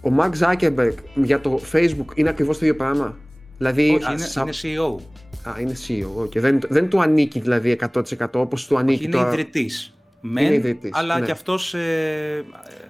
Ο Mark Zuckerberg για το Facebook είναι ακριβώς το ίδιο πράγμα; Δηλαδή, Όχι, α, είναι, σα- είναι CEO. Α, είναι CEO, okay. δεν, δεν του ανήκει δηλαδή 100% όπως του ανήκει Είναι τώρα. ιδρυτής. Είναι Μεν, ιδρυτής, αλλά ναι. και αυτός ε,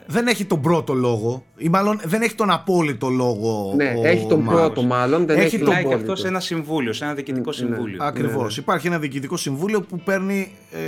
Δεν έχει τον πρώτο λόγο, ή μάλλον δεν έχει τον απόλυτο λόγο. Ναι, ο έχει τον Μάρκος. πρώτο μάλλον, δεν Έχει έχει, τον τον μιλάει και απόλυτο. αυτός σε ένα συμβούλιο, σε ένα διοικητικό Ναι. συμβούλιο. Ακριβώς. Ναι, Υπάρχει ένα διοικητικό συμβούλιο που παίρνει ε,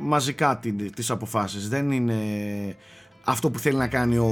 μαζικά την, τις αποφάσεις. Δεν είναι αυτό που θέλει να κάνει ο,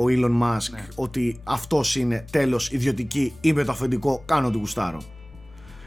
ο Elon Musk, Ναι. ότι αυτός είναι τέλος ιδιωτική ή με το αφεντικό κάνω του γουστάρω.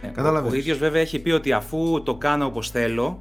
Ναι, Κατάλαβες. Ο, ο ίδιος βέβαια έχει πει ότι αφού το κάνω όπως θέλω,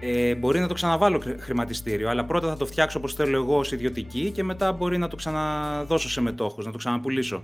ε, μπορεί να το ξαναβάλω χρη- χρηματιστήριο, αλλά πρώτα θα το φτιάξω όπως θέλω εγώ ως ιδιωτική και μετά μπορεί να το ξαναδώσω σε μετόχους, να το ξαναπουλήσω.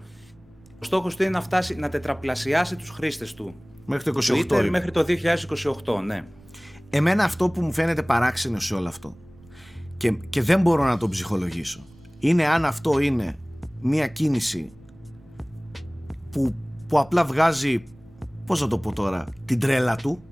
Ο στόχος του είναι να, φτάσει, να τετραπλασιάσει τους χρήστες του. Μέχρι το 28 Twitter είπε. μέχρι το 2028, ναι. Εμένα αυτό που μου φαίνεται παράξενο σε όλο αυτό και, και δεν μπορώ να το ψυχολογήσω είναι αν αυτό είναι μια κίνηση που, που απλά βγάζει πώς να το πω τώρα την τρέλα του;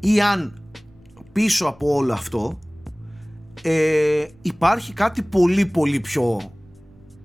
Ή αν πίσω από όλο αυτό ε, υπάρχει κάτι πολύ πολύ πιο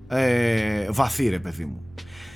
ε, βαθύ ρε παιδί μου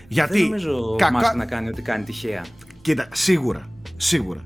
γιατί Δεν νομίζω ο κακά- Μάσκ να κάνει ό,τι κάνει τυχαία. Κοίτα, σίγουρα, σίγουρα.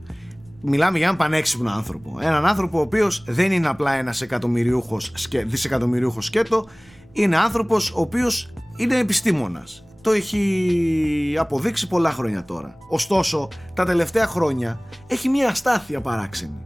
Μιλάμε για έναν πανέξυπνο άνθρωπο. Έναν άνθρωπο ο οποίος δεν είναι απλά ένας εκατομμυριούχος, σκε, δισεκατομμυριούχος σκέτο, είναι άνθρωπος ο οποίος είναι επιστήμονας. Το έχει αποδείξει πολλά χρόνια τώρα. Ωστόσο, τα τελευταία χρόνια έχει μια αστάθεια παράξενη.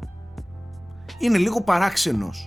Είναι λίγο παράξενος.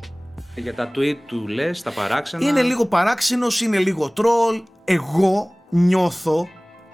Ε, Για τα tweet του λες, τα παράξενα. Είναι λίγο παράξενος, είναι λίγο τρόλ. Εγώ νιώθω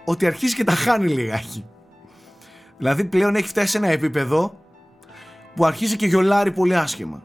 ότι αρχίζει και τα χάνει λιγάκι. Δηλαδή πλέον έχει φτάσει σε ένα επίπεδο που αρχίζει και γιολάρει πολύ άσχημα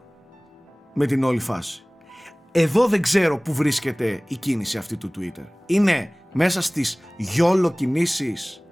με την όλη φάση. Εδώ δεν ξέρω που βρίσκεται η κίνηση αυτή του Twitter. Είναι μέσα στις γιόλο κινήσεις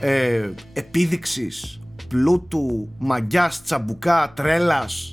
ε, επίδειξης πλούτου, μαγκιάς, τσαμπουκά, τρέλας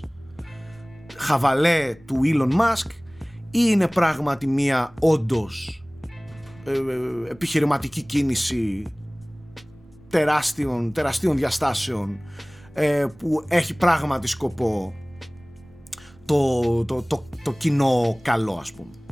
χαβαλέ του Elon Musk ή είναι πράγματι μία όντως ε, ε, επιχειρηματική κίνηση τεράστιων, τεραστίων διαστάσεων ε, που έχει πράγματι σκοπό το, το, το, το κοινό καλό ας πούμε.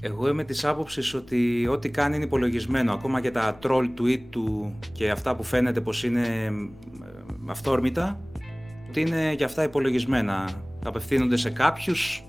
Εγώ είμαι της άποψης ότι ό,τι κάνει είναι υπολογισμένο. Ακόμα και τα troll tweet του και αυτά που φαίνεται πως είναι ε, αυθόρμητα, ότι είναι για αυτά υπολογισμένα. Απευθύνονται σε κάποιους,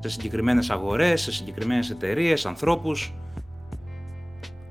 σε συγκεκριμένες αγορές, σε συγκεκριμένες εταιρείες, ανθρώπους.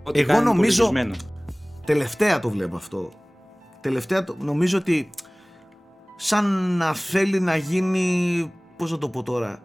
Ό,τι Εγώ κάνει είναι νομίζω- υπολογισμένο. Τελευταία το βλέπω αυτό. Τελευταία το, νομίζω ότι σαν να θέλει να γίνει, πώς να το πω τώρα,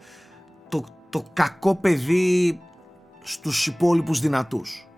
το, το κακό παιδί στους υπόλοιπους δυνατούς.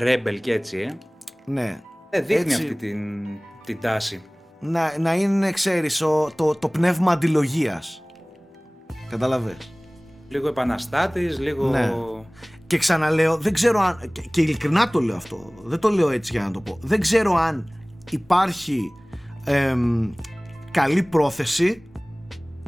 Rebel και έτσι, ε. Ναι. Ε, δείχνει Έτσι. αυτή την, την τάση. Να, να είναι, ξέρεις, ο- το, το πνεύμα αντιλογίας. Καταλαβες. Λίγο επαναστάτης, λίγο... Ναι. Και ξαναλέω, δεν ξέρω αν. Και, και ειλικρινά το λέω αυτό. Δεν το λέω έτσι για να το πω. Δεν ξέρω αν υπάρχει εμ, καλή πρόθεση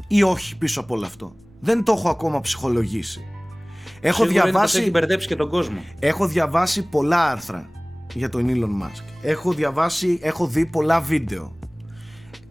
ή όχι πίσω από όλο αυτό. Δεν το έχω ακόμα ψυχολογήσει. Έχω Σίγουρα είναι πως διαβάσει, έχει μπερδέψει και τον κόσμο. έχω διαβάσει πολλά άρθρα για τον Elon Musk. Έχω διαβάσει, έχω δει πολλά βίντεο.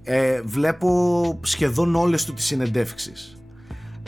Ε, βλέπω σχεδόν όλες του τις συνεντεύξεις.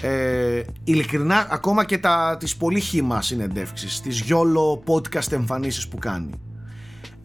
Ε, ειλικρινά, ακόμα και τα, τις πολύ χήμα συνεντεύξεις, τις γιόλο podcast εμφανίσεις που κάνει.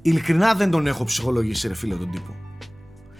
Ειλικρινά δεν τον έχω ψυχολογήσει ρε φίλε τον τύπο.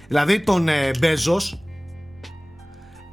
Δηλαδή τον ε, Bezos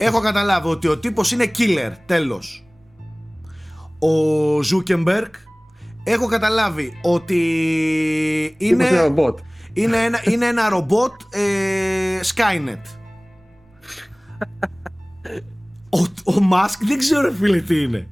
έχω καταλάβει ότι ο τύπος είναι killer, τέλος. Ο Zuckerberg έχω καταλάβει ότι Είναι... είναι, ρομπότ. είναι, ένα, είναι ένα ρομπότ ε, Skynet. Ο, ο Musk δεν ξέρω ρε φίλε τι είναι.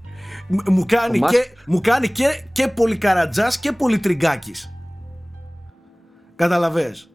Μ- Μου κάνει, Ο Musk- και, μου κάνει και, και πολύ καρατζάς και πολύ τριγκάκης. Καταλαβες.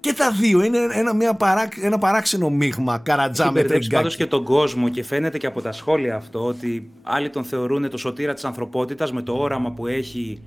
Και τα δύο είναι ένα, μια παράξ, ένα παράξενο μείγμα καρατζά Έχει με μπερδέψει πάντως τριγκάκι. και τον κόσμο και φαίνεται και από τα σχόλια αυτό ότι άλλοι τον θεωρούν το σωτήρα της ανθρωπότητας με το όραμα που έχει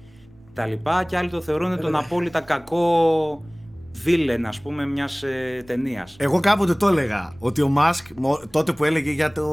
τα λοιπά και άλλοι τον θεωρούν τον απόλυτα κακό βίλεν ας πούμε μιας ε, ταινίας. Εγώ κάποτε το έλεγα ότι ο Μάσκ τότε που έλεγε για το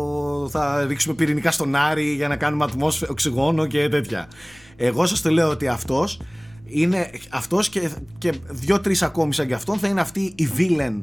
θα ρίξουμε πυρηνικά στον Άρη για να κάνουμε ατμόσφαιρα, οξυγόνο και τέτοια. Εγώ σας το λέω ότι αυτός είναι αυτός και, και δύο-τρεις ακόμη σαν και αυτόν θα είναι αυτή η villain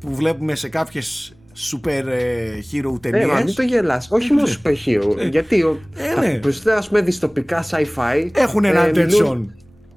που βλέπουμε σε κάποιες super ε, hero ταινίες. Ε, μα μην το γελάς. Όχι μόνο super hero. γιατί ο, Ε, τα ναι. περισσότερα ας πούμε δυστοπικά sci-fi Έχουν ε, ένα μιλούν- τέτοιον.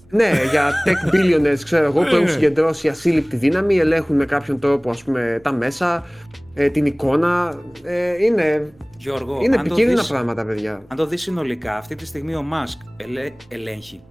Ναι, για tech billionaires, ξέρω εγώ, που Ε. έχουν συγκεντρώσει ασύλληπτη δύναμη, ελέγχουν με κάποιον τρόπο ας πούμε, τα μέσα, ε, την εικόνα. Ε, είναι Γιώργο, είναι αν το επικίνδυνα δεις- πράγματα, παιδιά. Αν το δεις συνολικά, αυτή τη στιγμή ο Μάσκ ελε- ελέγχει.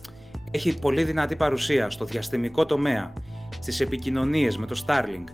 Έχει πολύ δυνατή παρουσία στο διαστημικό τομέα, στις επικοινωνίες με το Starlink,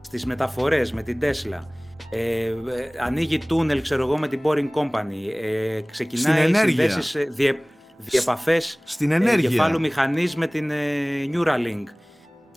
στις μεταφορές με την Tesla, ε, ε, ανοίγει τούνελ, ξέρω εγώ, με την Boring Company, ε, ξεκινάει Στην ενέργεια. συνδέσεις, ε, διε, διεπαφές Στην ε, ενέργεια. κεφάλου μηχανής με την ε, Neuralink.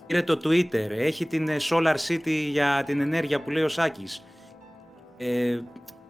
Πήρε το Twitter, έχει την ε, Solar City για την ενέργεια που λέει ο Σάκης. Ε,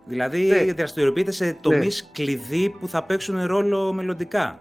δηλαδή Ναι. δραστηριοποιείται σε τομείς κλειδί που θα παίξουν ρόλο μελλοντικά.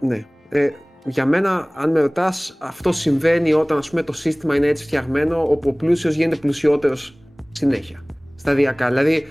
Ναι. Ε, για μένα, αν με ρωτάς, αυτό συμβαίνει όταν ας πούμε, το σύστημα είναι έτσι φτιαγμένο, όπου ο πλούσιος γίνεται πλουσιότερος συνέχεια. Σταδιακά. Δηλαδή,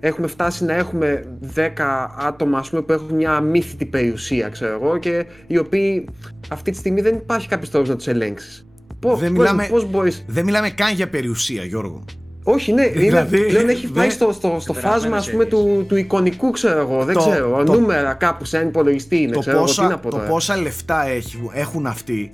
έχουμε φτάσει να έχουμε 10 άτομα ας πούμε, που έχουν μια αμύθιτη περιουσία, ξέρω εγώ, και οι οποίοι αυτή τη στιγμή δεν υπάρχει κάποιος τρόπος να τους ελέγξεις. Πώς, Δεν πώς, μιλάμε- πώς μπορείς... Δεν μιλάμε καν για περιουσία, Γιώργο. Όχι, ναι, είναι, Δηλαδή, πλέον έχει δεν- πάει στο, στο, στο Περασμένες φάσμα ας πούμε, έννοιες. του, του εικονικού, ξέρω εγώ. Δεν Το- ξέρω. το- νούμερα κάπου σε έναν υπολογιστή είναι. το, ξέρω εγώ, τι πόσα, να πω το τώρα. πόσα λεφτά έχει- έχουν αυτοί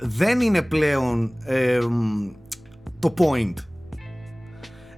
δεν είναι πλέον εμ, το point.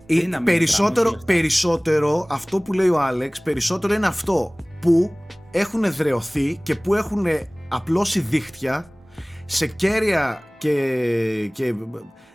Ε, Δύναμη περισσότερο, είναι πράγμα, περισσότερο αυτό που λέει ο Άλεξ περισσότερο είναι αυτό που έχουν δρεωθεί και που έχουν απλώσει δίχτυα σε κέρια και, και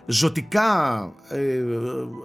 ζωτικά ε,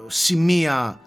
σημεία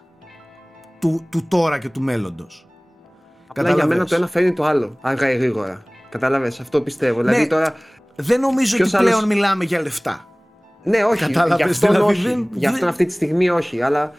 του, του τώρα και του μέλλοντος. Απλά για Κατάλαβες; μένα το ένα φέρνει το άλλο, αργά ή γρήγορα. Κατάλαβες, αυτό πιστεύω. Δηλαδή Ναι. τώρα. Δεν νομίζω Ποιος ότι πλέον άλλος- μιλάμε για λεφτά. Ναι, όχι. Κατάλαβες, για αυτόν δηλαδή όχι. δεν- για αυτόν δεν- αυτή τη στιγμή όχι. Αλλά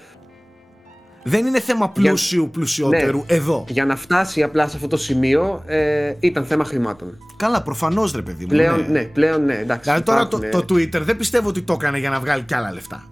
Δεν είναι θέμα πλούσιου πλουσιότερου Ναι. εδώ. για να φτάσει απλά σε αυτό το σημείο ε, ήταν θέμα χρημάτων. Καλά, προφανώς ρε παιδί μου. Πλέον, ναι. ναι, πλέον ναι. Εντάξει, Δηλαδή τώρα το, υπάρχουν, το Twitter δεν πιστεύω ότι το έκανε για να βγάλει κι άλλα λεφτά.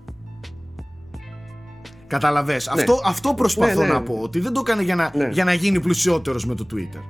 Καταλαβες. Αυτό, αυτό προσπαθώ Ναι, ναι. να πω. Ότι δεν το έκανε για να, Ναι. για να γίνει πλουσιότερος με το Twitter.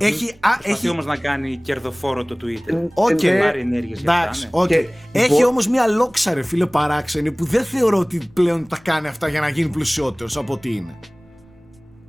Έχει, α, Προσπαθεί έχει, όμως να κάνει κερδοφόρο το Twitter. Οκ. Ναι. Πάρει ενέργειες για Εντάξει, αυτά, ναι. οκ. Και Έχει μπο- όμως μια λόξα ρε φίλε παράξενη που δεν θεωρώ ότι πλέον τα κάνει αυτά για να γίνει πλουσιότερος από ό,τι είναι.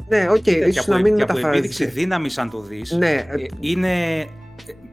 Ναι, οκ, Και ίσως από, να μην και από επίδειξη μεταφράζεται. δύναμης, αν το δεις, Ναι, ε, είναι.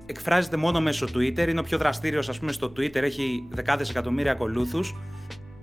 Εκφράζεται μόνο μέσω Twitter. Είναι ο πιο δραστήριος, ας πούμε, στο Twitter. Έχει δεκάδες εκατομμύρια ακολούθους.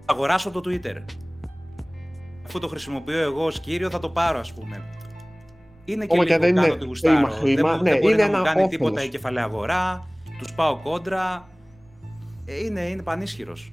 Αγοράσω το Twitter. Αφού το χρησιμοποιώ εγώ ως κύριο, θα το πάρω, ας πούμε. Είναι και Όμως και λίγο δεν κάτω είναι ότι γουστάρω. χρήμα, δεν, χρήμα. μπο- Ναι, δεν μπορεί είναι να μου ένα κάνει όφελος. τίποτα η κεφαλαία αγορά. Τους πάω κόντρα. Ε, είναι, είναι πανίσχυρος.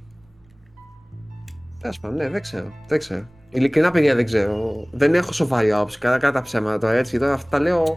Τέλος πάντων, ναι, δεν ξέρω. Δεν ξέρω. Ειλικρινά, παιδιά, δεν ξέρω. Δεν έχω σοβαρή άποψη. Κατά κατά ψέματα τώρα έτσι. Τώρα αυτά τα λέω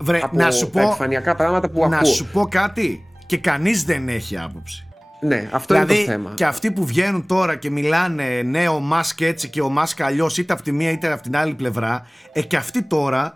Βρε, από να σου τα πω, επιφανειακά πράγματα που να ακούω. σου πω κάτι. Και κανείς δεν έχει άποψη. Ναι, αυτό δηλαδή, είναι το θέμα. και αυτοί που βγαίνουν τώρα και μιλάνε ναι ο Μασκ έτσι και ο Μασκ αλλιώς είτε από τη μία είτε από την άλλη πλευρά ε, και αυτοί τώρα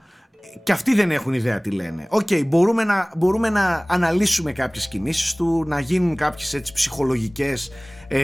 και αυτοί δεν έχουν ιδέα τι λένε. Οκ, μπορούμε, να, μπορούμε να αναλύσουμε κάποιες κινήσεις του, να γίνουν κάποιες έτσι ψυχολογικές, ε,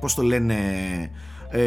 πώς το λένε, ε,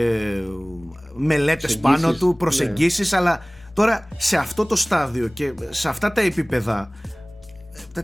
μελέτες Προσεγγίσεις, πάνω του, ναι. προσεγγίσεις, αλλά τώρα σε αυτό το στάδιο και σε αυτά τα επίπεδα ε,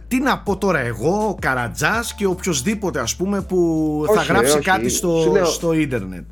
τι να πω τώρα εγώ, ο Καρατζάς και οποιοδήποτε ας πούμε που θα Όχι, γράψει όχι. κάτι στο, Σου λέω- στο ίντερνετ.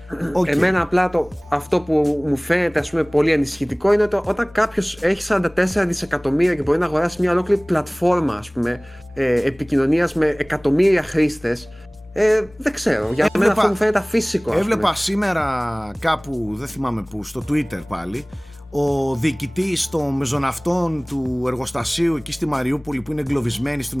Οκ. Εμένα απλά το, αυτό που μου φαίνεται ας πούμε, πολύ ανησυχητικό είναι το, όταν κάποιος έχει 44 δισεκατομμύρια και μπορεί να αγοράσει μια ολόκληρη πλατφόρμα ας πούμε, ε, επικοινωνίας με εκατομμύρια χρήστες ε, δεν ξέρω. Για μένα Έβλεπα- αυτό μου φαίνεται αφύσικο. ας πούμε. Έβλεπα σήμερα κάπου, δεν θυμάμαι πού, στο Twitter πάλι, ο διοικητής των μεζοναυτών του εργοστασίου εκεί στη Μαριούπολη που είναι εγκλωβισμένη στην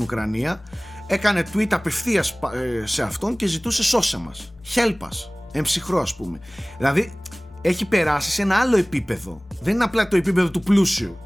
Ουκρανία έκανε tweet απευθείας σε αυτόν και ζητούσε σώσε μας, help us, εμψυχρό ας πούμε. Δηλαδή έχει περάσει σε ένα άλλο επίπεδο. Δεν είναι απλά το επίπεδο του πλούσιου.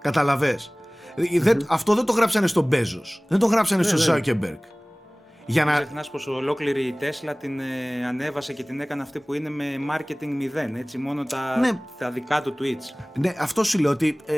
Καταλαβες. Ε, Δεν- αυτό δεν το γράψανε στον Μπέζος. Δεν το γράψανε στο ναι. Ζάκεμπεργκ. Για Να να, ξεχνάς πως ολόκληρη η Tesla την ε, ανέβασε και την έκανε αυτή που είναι με marketing μηδέν, έτσι, μόνο τα, Ναι. τα δικά του tweets. Ναι, αυτό σου λέω ότι ε,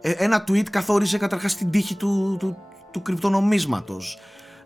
ε, ένα tweet καθόριζε καταρχάς την τύχη του, του, του κρυπτονομίσματος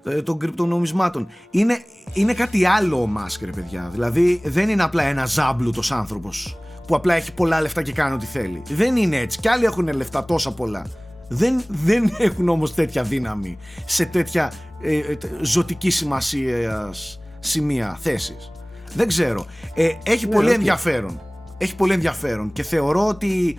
ε, των κρυπτονομισμάτων. Είναι, είναι κάτι άλλο ο Μάσκ, ρε παιδιά. Δηλαδή δεν είναι απλά ένας ζάμπλουτος άνθρωπος που απλά έχει πολλά λεφτά και κάνει ό,τι θέλει. Δεν είναι έτσι. Κι άλλοι έχουν λεφτά τόσα πολλά. Δεν, δεν έχουν όμως τέτοια δύναμη σε τέτοια ε, ε ζωτική σημασίας σημεία, θέσεις. Δεν ξέρω. Ε, έχει ναι, πολύ ενδιαφέρον. Έχει πολύ ενδιαφέρον και θεωρώ ότι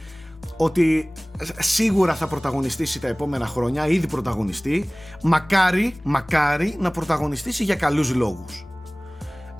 ότι σίγουρα θα πρωταγωνιστήσει τα επόμενα χρόνια, ήδη πρωταγωνιστεί, μακάρι, μακάρι να πρωταγωνιστήσει για καλούς λόγους.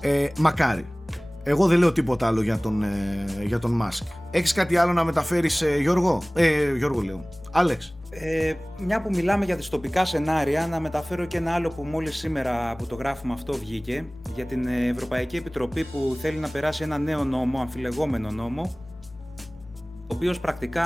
Ε, μακάρι. Εγώ δεν λέω τίποτα άλλο για τον, ε, για τον Μάσκ. Έχεις κάτι άλλο να μεταφέρεις ε, Γιώργο, ε, Γιώργο λέω, Άλεξ. Ε, μια που μιλάμε για δυστοπικά σενάρια, να μεταφέρω και ένα άλλο που μόλις σήμερα που το γράφουμε αυτό βγήκε για την Ευρωπαϊκή Επιτροπή που θέλει να περάσει ένα νέο νόμο, αμφιλεγόμενο νόμο, ο οποίος πρακτικά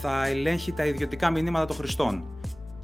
θα ελέγχει τα ιδιωτικά μηνύματα των χρηστών.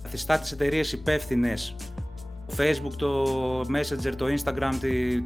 Θα θυστά τις εταιρείες υπεύθυνες το Facebook, το Messenger, το Instagram,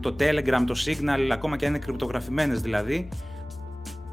το Telegram, το Signal, ακόμα και αν είναι κρυπτογραφημένες δηλαδή,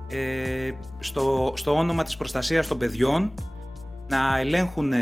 ε, στο, στο όνομα της προστασίας των παιδιών να ελέγχουν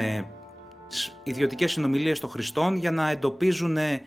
τις ιδιωτικές συνομιλίες των χρηστών για να εντοπίζουν ε,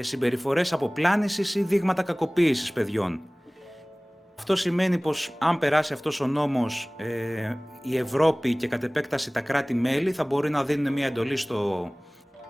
συμπεριφορές αποπλάνησης ή δείγματα κακοποίησης παιδιών. Αυτό σημαίνει πως αν περάσει αυτός ο νόμος ε, η Ευρώπη και κατ' επέκταση τα κράτη-μέλη θα μπορεί να δίνουν μια εντολή στο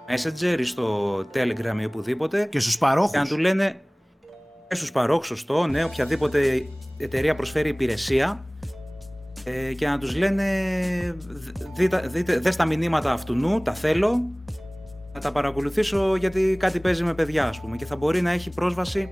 Messenger ή στο Telegram ή οπουδήποτε. Και στους παρόχους. Και να του λένε και στους παρόχους, σωστό, ναι, οποιαδήποτε εταιρεία προσφέρει υπηρεσία ε, και να τους λένε δείτε, δείτε, δες τα μηνύματα αυτού νου, τα θέλω, να τα παρακολουθήσω γιατί κάτι παίζει με παιδιά ας πούμε και θα μπορεί να έχει πρόσβαση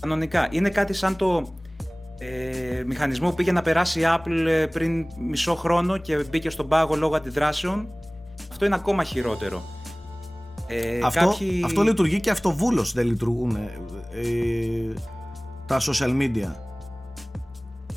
κανονικά. Είναι κάτι σαν το ε, μηχανισμό που πήγε να περάσει η Apple ε, πριν μισό χρόνο και μπήκε στον πάγο λόγω αντιδράσεων. Αυτό είναι ακόμα χειρότερο. Ε, αυτό, κάποιοι... αυτό λειτουργεί και αυτοβούλος δεν λειτουργούν ε, ε, τα social media.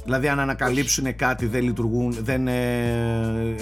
Δηλαδή αν ανακαλύψουν κάτι δεν λειτουργούν, δεν, ε,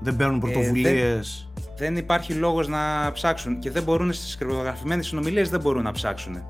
δεν παίρνουν πρωτοβουλίες. δεν, δεν, υπάρχει λόγος να ψάξουν και δεν μπορούν στις κρυπτογραφημένες συνομιλίες δεν μπορούν να ψάξουν.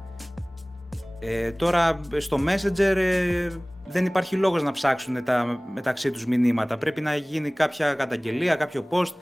Ε, τώρα στο Messenger ε, δεν υπάρχει λόγος να ψάξουν τα μεταξύ τους μηνύματα. Πρέπει να γίνει κάποια καταγγελία, κάποιο post.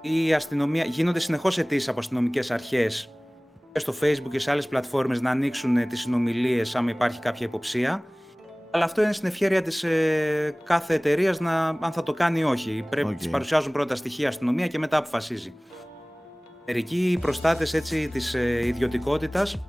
Η αστυνομία, γίνονται συνεχώς αιτήσεις από αστυνομικές αρχές και στο Facebook και σε άλλες πλατφόρμες να ανοίξουν τις συνομιλίες άμα υπάρχει κάποια υποψία. Αλλά αυτό είναι στην ευχαίρεια της ε, κάθε εταιρείας να αν θα το κάνει ή όχι. Πρέπει okay. τις παρουσιάζουν πρώτα στοιχεία αστυνομία και μετά αποφασίζει. Μερικοί προστάτες έτσι της ε, ιδιωτικότητας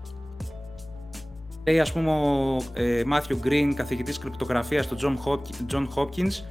Λέει ας πούμε ο Μάθιου Γκριν, καθηγητής κρυπτογραφίας του John Hopkins,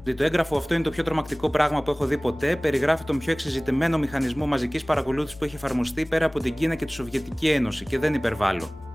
ότι το έγγραφο αυτό είναι το πιο τρομακτικό πράγμα που έχω δει ποτέ. Περιγράφει τον πιο εξεζητημένο μηχανισμό μαζικής παρακολούθησης που έχει εφαρμοστεί πέρα από την Κίνα και τη Σοβιετική Ένωση και δεν υπερβάλλω.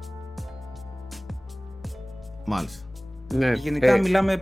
Μάλιστα. Ναι, Γενικά ε, μιλάμε...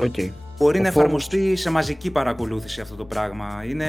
Okay. Μπορεί να εφαρμοστεί σε μαζική παρακολούθηση αυτό το πράγμα. Είναι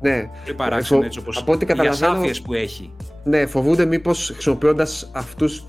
ναι. Πολύ παράξενο έτσι όπως από ό,τι οι που έχει. Ναι, φοβούνται μήπως χρησιμοποιώντας αυτούς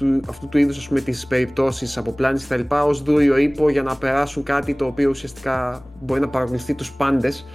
του είδους τις περιπτώσεις αποπλάνηση κτλ. ως δούριο ύπο για να περάσουν κάτι το οποίο ουσιαστικά μπορεί να παρακολουθεί τους πάντες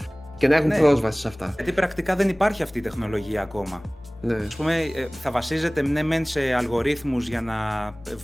και να έχουν ναι. πρόσβαση σε αυτά. Γιατί πρακτικά δεν υπάρχει αυτή η τεχνολογία ακόμα. Ναι. Ας πούμε, ε, θα βασίζεται ναι μεν σε αλγορίθμους για να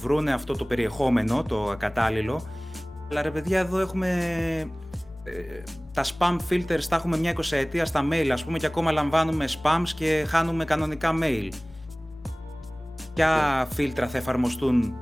βρούνε αυτό το περιεχόμενο, το ακατάλληλο, αλλά ρε παιδιά εδώ έχουμε ε, τα spam filters τα έχουμε μια εικοσαετία στα mail ας πούμε και ακόμα λαμβάνουμε spams και χάνουμε κανονικά mail. Ποια φίλτρα θα εφαρμοστούν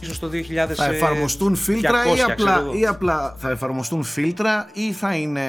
ίσως το 2000 Θα εφαρμοστούν φίλτρα ή, απλά, ή απλά θα εφαρμοστούν φίλτρα ή θα είναι...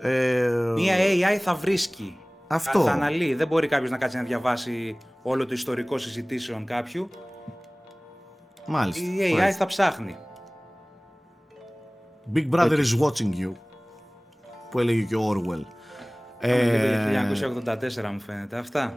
Ε... Μια AI θα βρίσκει. Αυτό. Θα αναλύει. Δεν μπορεί κάποιος να κάτσει να διαβάσει όλο το ιστορικό συζητήσεων κάποιου. Μάλιστα. Η AI θα ψάχνει. Big Brother is watching you. Που έλεγε και ο Orwell. Ε, 1984 μου φαίνεται. Αυτά.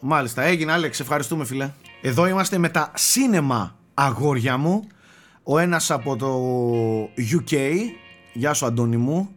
Μάλιστα. Έγινε, Άλεξ. Ευχαριστούμε, φίλε. Εδώ είμαστε με τα σίνεμα αγόρια μου. Ο ένας από το UK. Γεια σου, Αντώνη μου.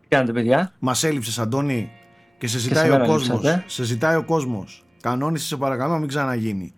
Τι κάνετε, παιδιά; Μας έλειψες, Αντώνη. Και σε ζητάει ο κόσμος. Σε ζητάει ο κόσμος. Κανόνισε, σε παρακαλώ, μην ξαναγίνει.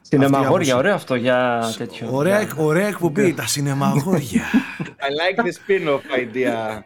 Σινεμαγόρια, ωραίο αυτό για τέτοιο. Ωραία, ωραία εκπομπή, τα σινεμαγόρια. I like the spin-off idea.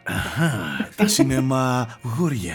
τα σινεμαγόρια.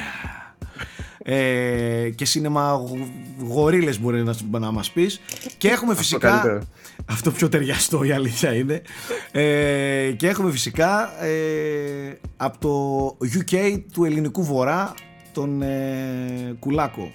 Ε, και σινεμα γορίλες μπορεί να, να μας πεις. Και έχουμε φυσικά καλύτερο. αυτό πιο ταιριαστό η αλήθεια είναι. Ε, και έχουμε φυσικά ε, από το UK του ελληνικού βορρά τον ε, Κουλάκο.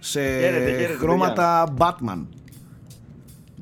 Σε Χαίρετε, χαίρετε, χρώματα Batman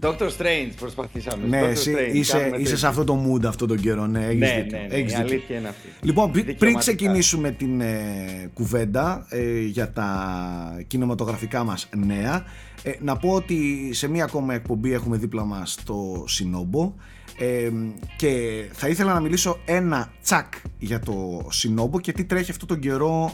Doctor Strange προσπαθήσαμε. ναι, Doctor εσύ Strange, είσαι, κάνουμε είσαι τέτοιο. σε αυτό το mood αυτόν τον καιρό ναι, έχεις Ναι, δίκιο, ναι, ναι, έχεις η δίκιο. αλήθεια είναι αυτή. Λοιπόν, πρι- πριν Δικαιωματικά. ξεκινήσουμε την ε, κουβέντα ε, για τα κινηματογραφικά μας νέα, ε, να πω ότι σε μία ακόμα εκπομπή έχουμε δίπλα μας το Σινόμπο ε, και θα ήθελα να μιλήσω ένα τσακ για το Σινόμπο και τι τρέχει αυτόν τον καιρό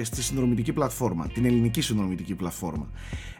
ε, στη συνδρομητική πλατφόρμα, την ελληνική συνδρομητική πλατφόρμα.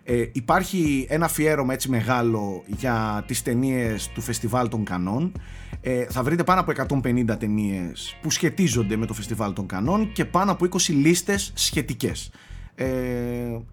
Ε, υπάρχει ένα αφιέρωμα έτσι μεγάλο για τις ταινίες του Φεστιβάλ των Κανών ε, θα βρείτε πάνω από 150 ταινίες που σχετίζονται με το Φεστιβάλ των Κανών και πάνω από 20 λίστες σχετικές. Ε,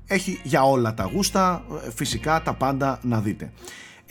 έχει για όλα τα γούστα, ε, φυσικά τα πάντα να δείτε.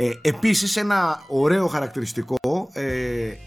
Ε, επίσης ένα ωραίο χαρακτηριστικό ε,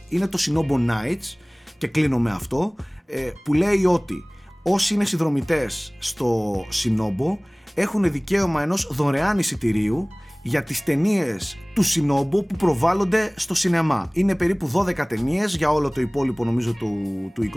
είναι το Sinobo Nights και κλείνω με αυτό ε, που λέει ότι όσοι είναι συνδρομητές στο Sinobo έχουν δικαίωμα ενός δωρεάν εισιτηρίου για τις ταινίες του Σινόμπο που προβάλλονται στο σινεμά. Είναι περίπου 12 ταινίες για όλο το υπόλοιπο νομίζω του, του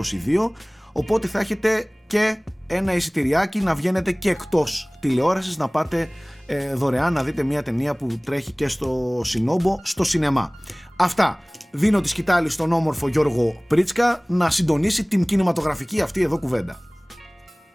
22 οπότε θα έχετε και ένα εισιτηριάκι να βγαίνετε και εκτός τηλεόρασης να πάτε ε, δωρεάν να δείτε μια ταινία που τρέχει και στο Σινόμπο στο σινεμά. Αυτά. Δίνω τη σκητάλη στον όμορφο Γιώργο Πρίτσκα να συντονίσει την κινηματογραφική αυτή εδώ κουβέντα.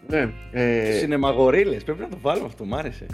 Ναι, ε, Σινεμαγορίλες, πρέπει να το βάλουμε αυτό, μ' άρεσε.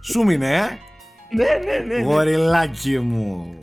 Σου μείνε, ε! ναι, ναι, ναι. Γοριλάκι μου.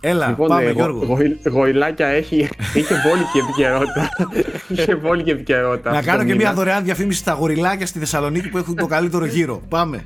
Έλα, λοιπόν, πάμε ε, γο- Γιώργο. γοη- γοηλάκια έχει, είχε βόλικη επικαιρότητα. είχε βόλικη επικαιρότητα. Να αυτό κάνω το και μήνα. μια δωρεάν διαφήμιση στα γοριλάκια στη Θεσσαλονίκη που έχουν το καλύτερο γύρο. Πάμε.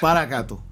Παρακάτω.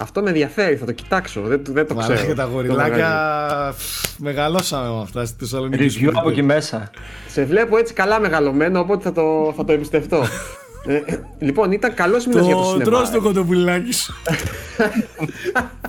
Αυτό με ενδιαφέρει, θα το κοιτάξω. Δεν, δεν το Μαλάκα, ξέρω. τα το γοριλάκια πφ, μεγαλώσαμε με αυτά στη Θεσσαλονίκη. Review από εκεί μέσα. μαγαζί. Σε βλέπω έτσι καλά μεγαλωμένο, οπότε θα το, θα το εμπιστευτώ. ε, λοιπόν, ήταν καλός μήνας για το Το σινεμά. τρως το κοτοπουλάκι σου.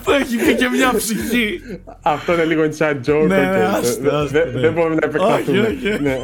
Που έχει πει και μια ψυχή. Αυτό είναι λίγο inside joke. Ναι, οκ. ναι, άστο, Δεν- άστο, δεν- ναι. Δεν μπορούμε να επεκταθούμε. Όχι, όχι. Ναι.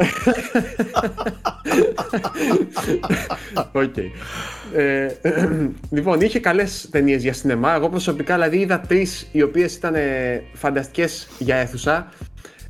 Οκ. Ε, λοιπόν, είχε καλές ταινίες για σινεμά. Εγώ προσωπικά δηλαδή είδα τρεις οι οποίες ήταν φανταστικές για αίθουσα.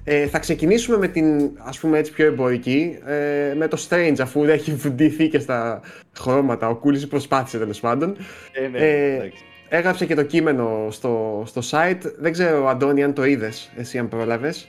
Ε, θα ξεκινήσουμε με την ας πούμε έτσι πιο εμπορική, ε, με το Strange αφού έχει ντυθεί και στα χρώματα. Ο Κούλης προσπάθησε τέλος πάντων. Ε, ναι, Ε, εντάξει. έγραψε και το κείμενο στο, στο site. Δεν ξέρω, Αντώνη, αν το είδες, εσύ αν πρόλαβες.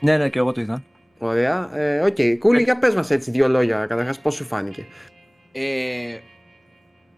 Ναι, ναι, και εγώ το είδα. Ωραία. Ε, Οκ. Κούλη, για πες μας έτσι δύο λόγια καταρχάς πώς σου φάνηκε. Ε,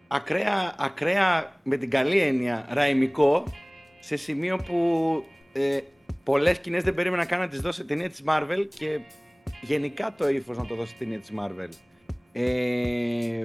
ακραία, ακραία, με την καλή έννοια, ραϊμικό, σε σημείο που ε, πολλές σκηνές δεν περίμενα καν να τις δώσει ταινία της Marvel και γενικά το ύφος να το δώσει ταινία της Marvel. Ε,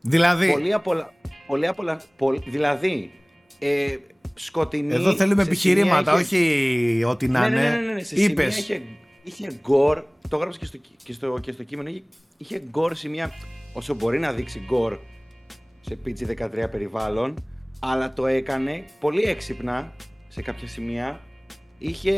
Δηλαδή, πολύ απολα... Πολύ απολα... πολ- Δηλαδή, ε, σκοτεινή... εδώ θέλουμε σε επιχειρήματα, σημεία είχε- όχι ό,τι να ναι, ναι, είναι. ναι, ναι, ναι. Σε σημεία Είπες. είχε, είχε γκορ, το έγραψε και στο, κι- και στο, και στο κείμενο, είχε, είχε γκορ σημεία όσο μπορεί να δείξει γκορ σε PG-13 περιβάλλον, αλλά το έκανε πολύ έξυπνα σε κάποια σημεία. Είχε,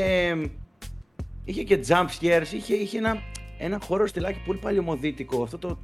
είχε και jump scares, είχε, είχε ένα, ένα χώρο στυλάκι πολύ παλιωμοδίτικο, αυτό το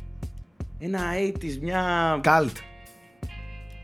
ένα 80's, μια Καλτ.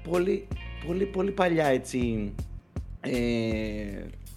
πολύ, πολύ, πολύ παλιά έτσι. Ε,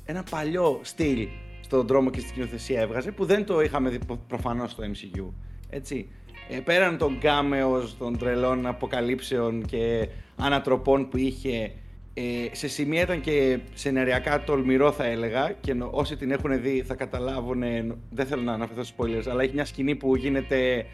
ένα παλιό στυλ στον δρόμο και στην σκηνοθεσία έβγαζε που δεν το είχαμε δει προ- προφανώς στο MCU. Έτσι. Ε, πέραν των cameos, των τρελών αποκαλύψεων και ανατροπών που είχε, ε, σε σημεία ήταν και σεναριακά τολμηρό θα έλεγα και νο- όσοι την έχουν δει θα καταλάβουν, ε, νο- δεν θέλω να αναφερθώ σε spoilers, αλλά έχει μια σκηνή που γίνεται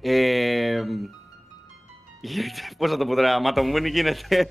ε, Γίνεται, πώς να το πω τώρα, μουνί γίνεται.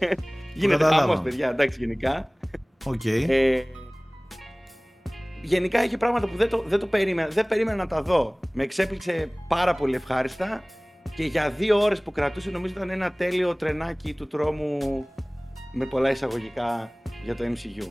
γίνεται κατάλαβα. χαμός, παιδιά, εντάξει, γενικά. Οκ. Ε, γενικά είχε πράγματα που δεν το, δεν το περίμενα, δεν περίμενα να τα δω. Με εξέπληξε πάρα πολύ ευχάριστα και για δύο ώρες που κρατούσε νομίζω ήταν ένα τέλειο τρενάκι του τρόμου με πολλά εισαγωγικά για το MCU.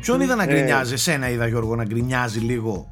Ποιον είδα να Ε, γκρινιάζει, εσένα είδα Γιώργο να γκρινιάζει λίγο.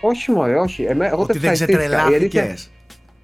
Όχι μωρέ, όχι. Εμέ, εγώ Ότι δεν ευχαριστήθηκα. Η αλήθεια- ξετρελάθηκες.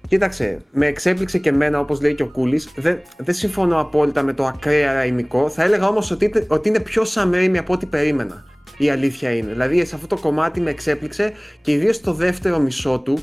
Κοίταξε, με εξέπληξε και εμένα όπως λέει και ο Κούλης. Δεν, δεν συμφωνώ απόλυτα με το ακραία ραϊμικό. Θα έλεγα όμως ότι, είτε- ότι είναι πιο Sam Raimi από ό,τι περίμενα. η αλήθεια είναι. Δηλαδή σε αυτό το κομμάτι με εξέπληξε και ιδίως στο δεύτερο μισό του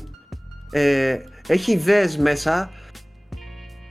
ε, έχει ιδέες μέσα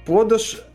που όντως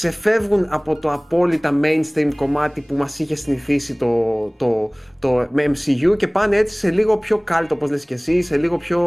ξεφεύγουν από το απόλυτα mainstream κομμάτι που μας είχε συνηθίσει το, το, το MCU και πάνε έτσι σε λίγο πιο cult όπως λες και εσύ, σε λίγο πιο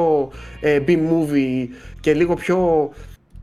ε, B-movie και λίγο πιο,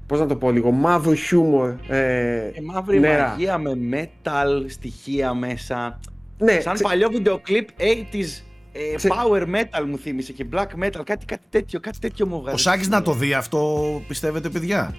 πώς να το πω λίγο, μαύρο χιούμορ. Ε, Και μαύρη ναι, μαγεία με metal στοιχεία μέσα. ναι, Σαν ξε- παλιό βίντεο κλιπ 80s ε, Ξε- power metal μου θύμισε και black metal, κάτι, κάτι τέτοιο, κάτι τέτοιο μου βγάζει. Ο Σάκης να το δει αυτό, πιστεύετε, παιδιά;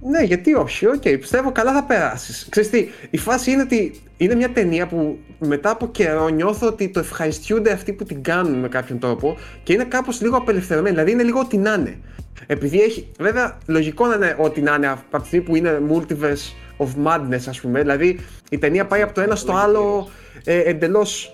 Ναι, γιατί όχι, οκ, πιστεύω καλά θα περάσεις. Ξέρεις τι, η φάση είναι ότι είναι μια ταινία που μετά από καιρό νιώθω ότι το ευχαριστιούνται αυτοί που την κάνουν με κάποιον τρόπο και είναι κάπως λίγο απελευθερωμένη, δηλαδή είναι λίγο ό,τι να είναι. Επειδή έχει, βέβαια, λογικό να είναι ό,τι να είναι από τη στιγμή που είναι multiverse of madness, ας πούμε. Δηλαδή η ταινία πάει από το ένα στο άλλο ε, εντελώς.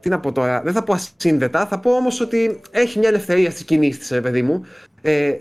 Τι να πω τώρα, δεν θα πω ασύνδετα, θα πω όμως ότι έχει μια ελευθερία στις κινήσεις της, παιδί μου. Ε,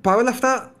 Παρ' όλα αυτά,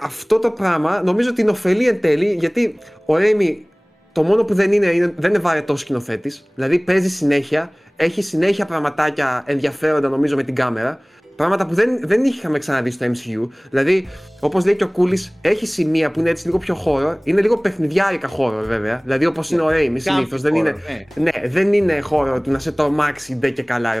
αυτό το πράγμα νομίζω την ωφελεί εν τέλει γιατί ο Ρέιμι το μόνο που δεν είναι, είναι δεν είναι βαρετός σκηνοθέτης. Δηλαδή παίζει συνέχεια, έχει συνέχεια πραγματάκια ενδιαφέροντα νομίζω με την κάμερα. Πράγματα που δεν, δεν είχαμε ξαναδεί στο MCU. Δηλαδή, όπως λέει και ο Κούλης, έχει σημεία που είναι έτσι λίγο πιο χώρο. Είναι λίγο παιχνιδιάρικα χώρο βέβαια. Δηλαδή, όπως είναι ο Ρέιμι συνήθως. Δεν horror, είναι, ναι, δεν είναι χώρο του να σε τρομάξει ντε και καλά, ρε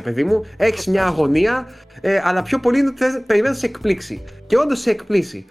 παιδί μου. Έχεις μια αγωνία, ε, αλλά πιο πολύ είναι ότι θες- περιμένεις να σε εκπλήξει. Και όντως σε εκπλήσει.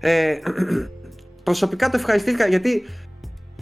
Ε, προσωπικά το ευχαριστήθηκα γιατί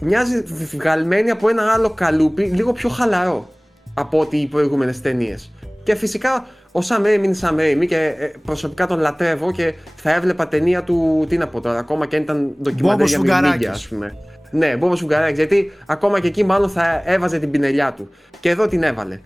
μοιάζει βγαλμένη από ένα άλλο καλούπι, λίγο πιο χαλαρό από ό,τι οι προηγούμενες ταινίες. Και φυσικά ο Sam Raimi είναι Sam Raimi και ε, προσωπικά τον λατρεύω και θα έβλεπα ταινία του, τι να πω τώρα, ακόμα και αν ήταν ντοκιμαντέρ Μπόμπος για Φουγγαράκης. μυρμήγκια, ας πούμε. Ναι, Μπόμπο Φουγκαράκη, γιατί ακόμα και εκεί μάλλον θα έβαζε την πινελιά του. Και εδώ την έβαλε.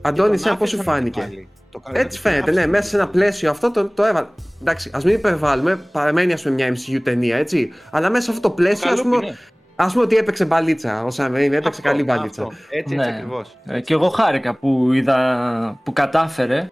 Αντώνη, εσένα πώς σου φάνηκε; Έτσι φαίνεται, ναι, μέσα σε ένα πλαίσιο αυτό το, το έβαλε. Εντάξει, ας μην υπερβάλλουμε, παραμένει ας πούμε μια MCU ταινία, έτσι. Αλλά μέσα σε αυτό το πλαίσιο, ας πούμε, ναι. ας πούμε ότι έπαιξε μπαλίτσα. Ο Sam Raimi έπαιξε Αυτό, καλή μπαλίτσα. αυτό. Έτσι, Ναι. έτσι ακριβώς. Ε, και εγώ χάρηκα που είδα που κατάφερε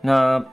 να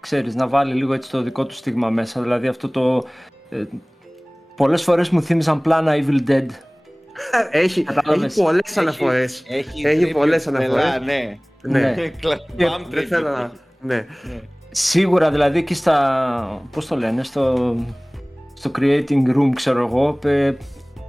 ξέρεις να βάλει λίγο έτσι το δικό του στίγμα μέσα δηλαδή αυτό το ε, πολλές φορές μου θύμισαν πλάνα Evil Dead Ε, Έχει, Κατάλαβες. έχει πολλές αναφορές. Έχει, Έχει tribute, πολλές πελά, αναφορές. Ναι. Ναι. Ναι. Κλα- Bam Δεν tribute. θέλω να. Ναι. σίγουρα δηλαδή και στα πώς το λένε στο, στο creating room ξέρω εγώ ε,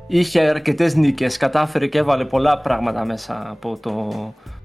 είχε αρκετές νίκες κατάφερε και έβαλε πολλά πράγματα μέσα από, το,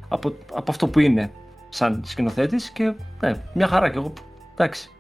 από, από αυτό που είναι σαν σκηνοθέτης και ναι, μια χαρά και εγώ εντάξει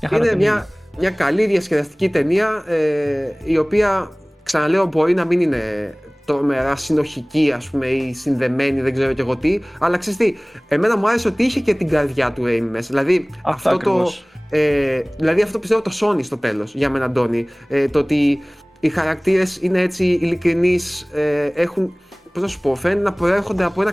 μια χαρά Είναι ταινία. μια, μια καλή διασκεδαστική ταινία ε, η οποία ξαναλέω μπορεί να μην είναι τρομερά συνοχική ας πούμε ή συνδεμένη δεν ξέρω και εγώ τι αλλά ξέρεις τι, εμένα μου άρεσε ότι είχε και την καρδιά του Raimi μέσα δηλαδή Αυτό αυτό, το, ακριβώς. ε, δηλαδή αυτό πιστεύω το Sony στο τέλος για μένα Αντώνη ε, το ότι οι χαρακτήρες είναι έτσι ειλικρινείς ε, έχουν Πώς να σου πω, φαίνεται να προέρχονται από ένα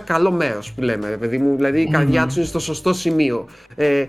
καλό μέρος που λέμε, ρε παιδί μου. Δηλαδή η καρδιά τους είναι στο σωστό σημείο. Ε,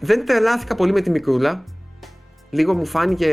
δεν τρελάθηκα πολύ με τη μικρούλα. Λίγο μου φάνηκε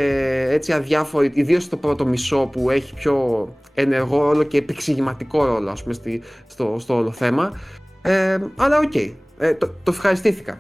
έτσι αδιάφορη, ιδίως στο πρώτο μισό που έχει πιο ενεργό ρόλο και επεξηγηματικό ρόλο, ας πούμε, στη, στο, στο όλο θέμα. Ε, αλλά οκ, ε, το, το ευχαριστήθηκα.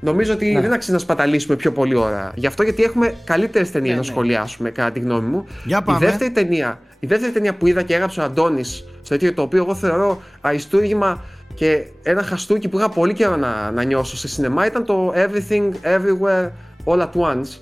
Νομίζω ότι Ναι. δεν αξίζει να σπαταλήσουμε πιο πολύ ώρα. Γι' αυτό γιατί έχουμε καλύτερες ταινίες Ναι, να ναι. σχολιάσουμε, κατά τη γνώμη μου. Για Η πάμε. δεύτερη, ταινία, η δεύτερη ταινία που είδα και έγραψε ο Αντώνης στο τέτοιο το οποίο εγώ θεωρώ αριστούργημα και ένα χαστούκι που είχα πολύ καιρό να, να νιώσω σε σινεμά ήταν το Everything Everywhere All at Once.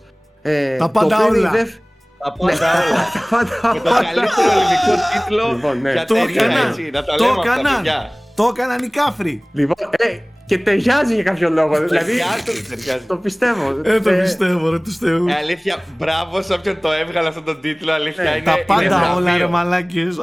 Ε, Τα το πάντα οποίο είναι η όλα. δεύ- Τα πάντα όλα. Τα πάντα Με το όλα. καλύτερο ελληνικό τίτλο Λοιπόν, ναι. για Το ταινία, έκαναν. έτσι, να τα Το λέμε αυτά, έκαναν. παιδιά. Το έκαναν οι κάφροι. Λοιπόν, ε, και ταιριάζει για κάποιο λόγο. δηλαδή, Ταιριάζει, ταιριάζει. το πιστεύω. Ε, το Ε, πιστεύω, ρε, του Θεού. Ε, αλήθεια, μπράβο σε όποιον το έβγαλε αυτόν τον τίτλο. Αλήθεια Ναι, είναι. Τα είναι πάντα βραβείο. όλα, ρε μαλάκες.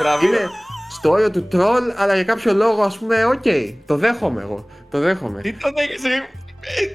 Βραβείο. Είναι στο όριο του τρόλ, αλλά για κάποιο λόγο, ας πούμε, οκ, το δέχομαι εγώ. Το δέχομαι. Τι τον έχεις ρε. Ε,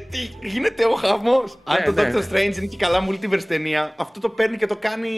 τι γίνεται ο χαμός. Αν το ναι, Doctor ναι. Strange είναι και καλά multiverse ταινία, αυτό το παίρνει και το κάνει.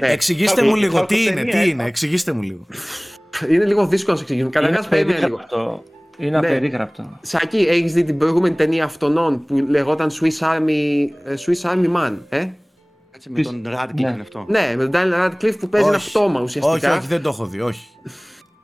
Ναι. Εξηγήστε Χαλκο- μου λίγο, τι είναι, χαλκοταινία, τι ε. είναι, εξηγήστε μου λίγο. Είναι λίγο δύσκολο να σε εξηγήσουμε. είναι Καταρχάς, περίμενε λίγο. απερίγραπτο είναι Ναι. απερίγραπτο Σάκη, έχεις δει την προηγούμενη ταινία αυτωνών που λεγόταν Swiss Army, ε, Swiss Army Man, ε; Κάτσε με τον Radcliffe Ναι. είναι αυτό. Ναι, με τον Daniel Radcliffe που παίζει ένα Όχι. πτώμα ουσιαστικά. Όχι, όχι, δεν το έχω δει, όχι.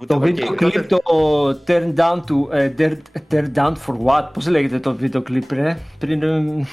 Ούτε Το εγώ. βίντεο Οκ, κλιπ τότε- το Turn Down to... ε, Turn- Turn Down for what? Πώς λέγεται το βίντεο κλιπ ρε; Πριν... ε,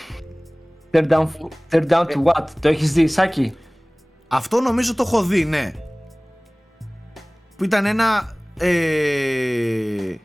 Turn down, turn down to what? Το έχεις δει Σάκη; Αυτό νομίζω το έχω δει, ναι. που ήταν ένα ε,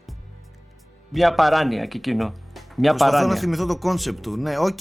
Μια παράνοια και εκείνο. Μια προσπαθώ να παράνοια. θυμηθώ το concept του ναι οκ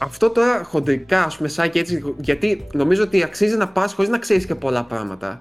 Αυτό τώρα χοντρικά, ας πούμε, Σάκη έτσι, γιατί νομίζω ότι αξίζει να πας χωρίς να ξέρεις και πολλά πράγματα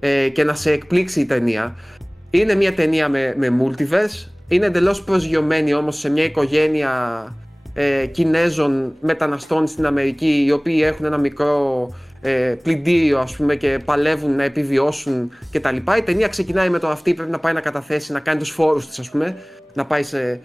ε, και να σε εκπλήξει η ταινία. Είναι μια ταινία με, με multiverse, είναι εντελώς προσγειωμένη όμως σε μια οικογένεια ε, Κινέζων μεταναστών στην Αμερική, οι οποίοι έχουν ένα μικρό ε, πλυντήριο, ας πούμε, και παλεύουν να επιβιώσουν κτλ. Η ταινία ξεκινάει με το αυτή πρέπει να πάει να καταθέσει, να κάνει τους φόρους της, ας πούμε, να πάει σε,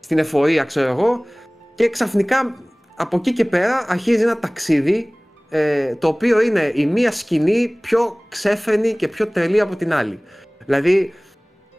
στην εφορία, ξέρω εγώ, και ξαφνικά από εκεί και πέρα αρχίζει ένα ταξίδι ε, το οποίο είναι η μία σκηνή πιο ξέφρενη και πιο τρελή από την άλλη. Δηλαδή,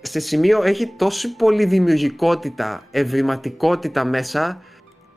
σε σημείο έχει τόση πολύ δημιουργικότητα, ευρηματικότητα μέσα.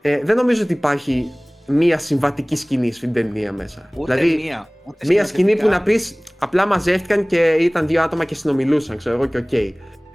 Ε, δεν νομίζω ότι υπάρχει μία συμβατική σκηνή στην ταινία μέσα. Ούτε δηλαδή, μία. Ούτε Μία σκηνή που να σκηνοθετικά. πεις απλά μαζεύτηκαν και ήταν δύο άτομα και συνομιλούσαν, ξέρω εγώ και οκ.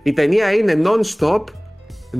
Η ταινία είναι non-stop,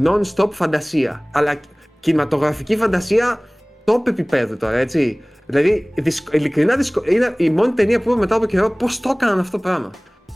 non-stop φαντασία. Αλλά κινηματογραφική φαντασία top επίπεδου τώρα, έτσι. Δηλαδή, δυσκ- ειλικρινά δυσκο... είναι η μόνη ταινία που είπα μετά από καιρό πώς το έκαναν αυτό το πράγμα.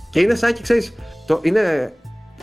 Και είναι σαν και ξέρεις, είναι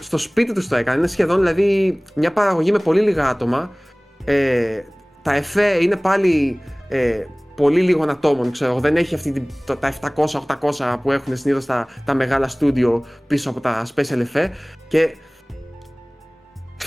στο σπίτι τους το έκαναν. Είναι σχεδόν δηλαδή μια παραγωγή με πολύ λίγα άτομα. Ε, τα εφέ είναι πάλι ε, πολύ λίγων ατόμων, ξέρω εγώ. Δεν έχει αυτή την, το- τα 700-800 που έχουν συνήθως τα, τα μεγάλα στούντιο πίσω από τα special εφέ. Και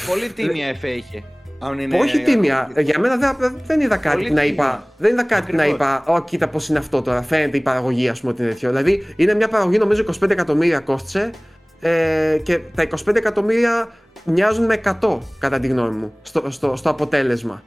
Πολύ τίμια εφέ είχε. Αν είναι- όχι τίμια. Για μένα δεν, δεν είδα κάτι Πολύ που να τίμια. είπα. Δεν είδα κάτι που να Ακριβώς. είπα. Ω, κοίτα πώς είναι αυτό τώρα. Φαίνεται η παραγωγή, ας πούμε, ότι είναι τέτοιο. Δηλαδή, είναι μια παραγωγή, νομίζω, 25 εκατομμύρια κόστησε. Ε, και τα 25 εκατομμύρια μοιάζουν με 100, κατά τη γνώμη μου, στο, στο, στο αποτέλεσμα.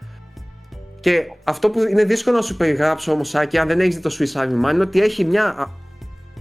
Και αυτό που είναι δύσκολο να σου περιγράψω όμως, Σάκη, αν δεν έχεις δει το Swiss Army Man, είναι ότι έχει μια α-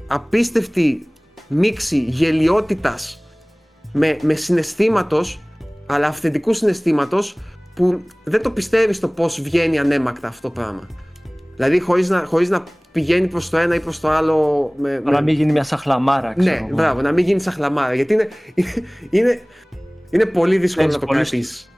απίστευτη μίξη γελιότητας με, με συναισθήματος, αλλά αυθεντικού συναισθήματος, που δεν το πιστεύεις το πώς βγαίνει ανέμακτα αυτό το πράγμα. Δηλαδή χωρίς να, χωρίς να πηγαίνει προς το ένα ή προς το άλλο με, Να μην γίνει μια σαχλαμάρα, ξέρω ναι, εγώ. μπράβο, να μην γίνει σαν χλαμάρα. Γιατί είναι, είναι, είναι πολύ δύσκολο Παίρνεις να το πολύ κρατήσεις.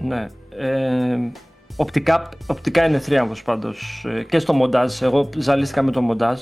Ναι. Ε, οπτικά, οπτικά είναι θρίαμβος πάντως. Ε, και στο μοντάζ. Εγώ ζαλίστηκα με το μοντάζ.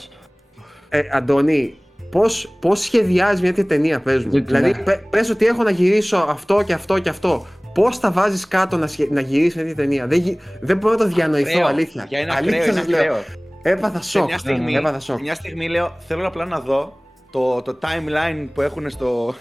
Ε, Αντώνη, πώς, πώς σχεδιάζει μια τέτοια ταινία, πες μου. Δεν- δηλαδή, ναι. πε- πες ότι έχω να γυρίσω αυτό και αυτό και αυτό. Πώς τα βάζεις κάτω να, σχε... να γυρίσεις μια τέτοια ταινία; Δεν, γι- δεν μπορώ να το διανοηθώ, Ακραίο. αλήθεια. Για ένα αλήθεια ακραίο, σας είναι λέω. ακραίο. Έπαθα Σε σοκ. μια στιγμή, Έπαθα σοκ. σε μια στιγμή λέω, θέλω απλά να δω το, το timeline που έχουν στο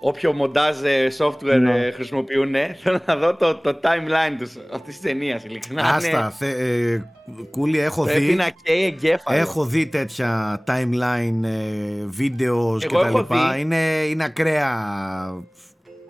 όποιο μοντάζ ε, software Ναι. ε, χρησιμοποιούν. Θέλω να δω το, το timeline τους αυτής της ταινίας, ειλικρινά. Άστα, είναι- θε, ε, Κούλη, έχω Πρέπει δει, να καίει εγκέφαλος. έχω δει τέτοια timeline ε, βίντεος και Εγώ τα έχω λοιπά. δει. Είναι, είναι ακραία.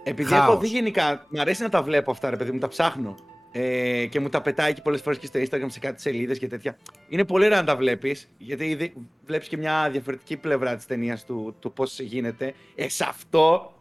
Επειδή Χάος. έχω δει γενικά, μου αρέσει να τα βλέπω αυτά, ρε παιδί μου, τα ψάχνω. Ε, και μου τα πετάει και πολλές φορές και στο Instagram σε κάτι σελίδες και τέτοια. Είναι πολύ ωραία να τα βλέπεις, γιατί βλέπεις και μια διαφορετική πλευρά της ταινίας του, του πώς γίνεται. Ε, σε αυτό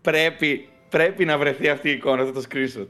πρέπει, πρέπει να βρεθεί αυτή η εικόνα, αυτό το screenshot.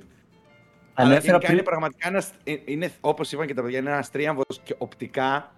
Αλλά Ανέφερα γενικά πριν... είναι πραγματικά ένας, ε, είναι, όπως είπαν και τα παιδιά, είναι ένας τρίαμβος και οπτικά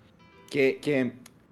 και, και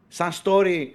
σαν story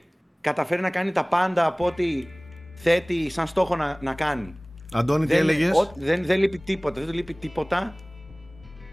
καταφέρει να κάνει τα πάντα από ό,τι θέτει σαν στόχο να, να κάνει. Αντώνη, τι Δεν, έλεγες; ο- δεν, δεν λείπει τίποτα, δεν του λείπει τίποτα.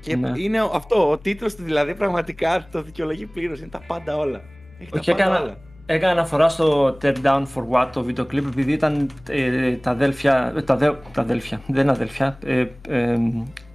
Και Ναι. είναι αυτό, ο τίτλος του δηλαδή πραγματικά το δικαιολογεί πλήρως, είναι τα πάντα όλα. Έχει Όχι, τα πάντα έκανα, όλα. Έκανα αναφορά στο Tear Down for What το βίντεο κλιπ επειδή ήταν ε, τα αδέλφια, ε, τα, δε, τα αδέλφια, δεν είναι αδέλφια, ε, ε,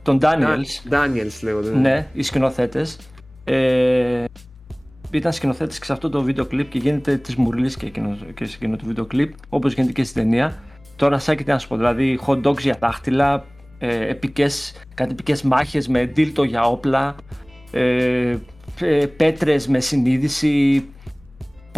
των Daniels, Daniels λέγονται. ναι, οι σκηνοθέτες. Ε, ήταν σκηνοθέτες και σε αυτό το βίντεο κλιπ και γίνεται της μουρλής και, εκείνο- και σε εκείνο το βίντεο κλιπ, όπως γίνεται και στην ταινία. Τώρα, σάκι τι να σου πω, δηλαδή hot dogs για δάχτυλα, ε, επικές, κάτι επικές μάχες με δίλτο για όπλα, ε, ε, πέτρες με συνείδηση,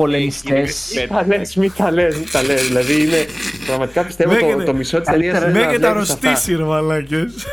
πολεμιστές. Ε, Μην τα λες, μην τα λες, μην τα λες. Δηλαδή είναι, πραγματικά πιστεύω το, Μέγενε- το μισό της καλύτερα ταινίας είναι είναι Με να και τα βλέπεις αυτά. αρρωστήσει, ρε μαλάκες.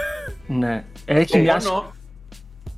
Ναι. Έχει Το μια... μόνο,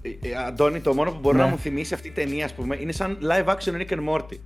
ε, ε, Αντώνη, το μόνο που μπορεί Ναι. να μου θυμίσει αυτή η ταινία, ας πούμε, είναι σαν live action Rick and Morty.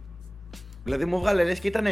Δηλαδή μου βγάλε λες και ήταν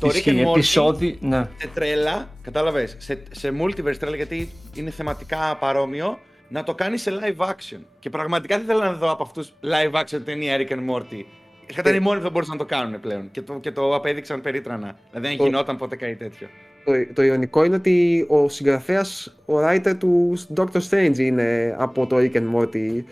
το Rick Ισχύει, and Morty επεισόδι, ναι. σε τρέλα, κατάλαβες, σε, σε multiverse τρέλα γιατί είναι θεματικά παρόμοιο, να το κάνει σε live action. Και πραγματικά δεν θέλω να δω από αυτούς live action ταινία Rick and Morty. Θα ήταν οι μόνοι που θα μπορούσαν να το κάνουν πλέον και το, και το απέδειξαν περίτρανα. Δηλαδή δεν Το- γινόταν ποτέ κάτι τέτοιο. Το, το ιονικό είναι ότι ο συγγραφέας, ο writer του Doctor Strange είναι από το Rick and Morty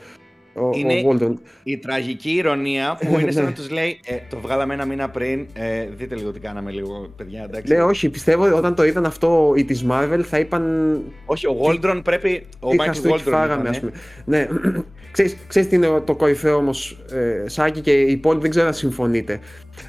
ο, Είναι- ο Waldron. Η τραγική ηρωνία που είναι σαν να Ναι. τους λέει ε, Το βγάλαμε ένα μήνα πριν. Ε, δείτε λίγο τι κάναμε λίγο, παιδιά. Εντάξει. Ναι, όχι, πιστεύω όταν το είδαν αυτό οι της Marvel θα είπαν όχι, ο Waldron πρέπει. Ο τι Michael χαστούκι Waldron. φάγαμε, ήταν, ας πούμε. Ναι, ξέρεις, ξέρεις τι είναι το κορυφαίο όμως, ε, Σάκη και οι υπόλοιποι δεν ξέρω αν συμφωνείτε.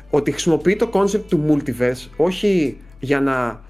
Ότι χρησιμοποιεί το concept του multiverse όχι για να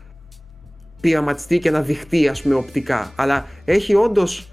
πειραματιστεί και να δειχτεί ας πούμε οπτικά, αλλά έχει όντως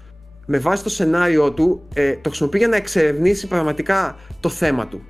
με βάση το σενάριο του ε, το χρησιμοποιεί για να εξερευνήσει πραγματικά το θέμα του.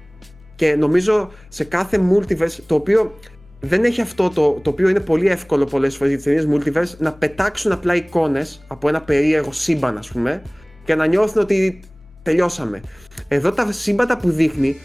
Και νομίζω σε κάθε multiverse, το οποίο δεν έχει αυτό το, το οποίο είναι πολύ εύκολο πολλές φορές για τις ταινίες multiverse, να πετάξουν απλά εικόνες από ένα περίεργο σύμπαν ας πούμε και να νιώθουν ότι τελειώσαμε. Εδώ τα σύμπαντα που δείχνει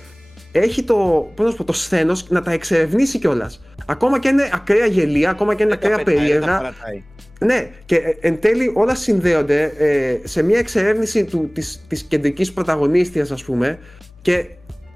έχει το, πώς να σου πω, το σθένος να τα εξερευνήσει κιόλας. Ακόμα και είναι ακραία γελία, ακόμα και είναι Δεν τα ακραία πετάει, δεν τα περίεργα. παρατάει. Ναι, και ε, εν τέλει όλα συνδέονται ε, σε μια εξερεύνηση του, της, της κεντρικής πρωταγωνίστριας ας πούμε και,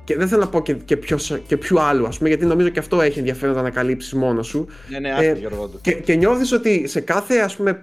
και δεν θέλω να πω και, και, ποιος, και ποιου άλλου ας πούμε γιατί νομίζω και αυτό έχει ενδιαφέρον να ανακαλύψεις μόνος σου Ναι, ναι, Ε, άστο Γιώργο του. και, και νιώθεις ότι σε κάθε ας πούμε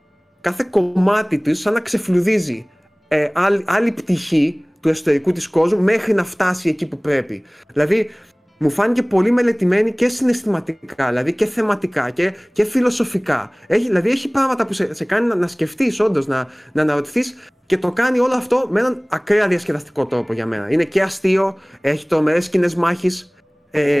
κάθε κομμάτι της σαν να ξεφλουδίζει ε, άλλη, άλλη πτυχή του εσωτερικού της κόσμου μέχρι να φτάσει εκεί που πρέπει. Δηλαδή μου φάνηκε πολύ μελετημένη και συναισθηματικά, δηλαδή και θεματικά και, και φιλοσοφικά. Έχει, δηλαδή έχει πράγματα που σε, σε κάνει να, να σκεφτείς όντως, να, να αναρωτηθείς και το κάνει όλο αυτό με έναν ακραία διασκεδαστικό τρόπο για μένα. Είναι και αστείο, έχει τρομερές σκηνές μάχης, ε,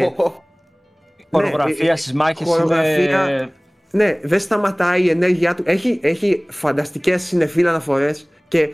Χορογραφία ε, στις μάχες χορογραφία. είναι... ναι, δεν σταματάει η ενέργειά του. Έχει, έχει φανταστικές συνεφίλ αναφορές και,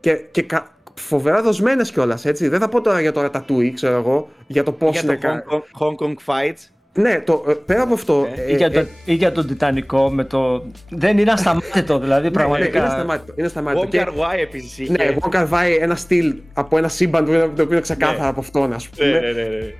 και, και κα- φοβερά δοσμένες κιόλας, έτσι. Δεν θα πω τώρα για το Ratatouille, ξέρω εγώ, για το πώς Για είναι. το κα- Hong Kong, Hong Kong Fights. Ναι, το, ε, πέρα από αυτό. Ε, Ή για, ε, το, ή για τον Τιτανικό με το... Δεν είναι ασταμάτητο, δηλαδή ναι, ναι, πραγματικά. είναι ασταμάτητο. Είναι ασταμάτητο. Wong Και- Kar Wai επίσης είχε. Ναι, Wong Kar Wai ένα στυλ από ένα σύμπαν που είναι, το οποίο είναι ξεκάθαρα Ναι. από αυτόν, ας Ναι, πούμε. ναι, ναι, ναι.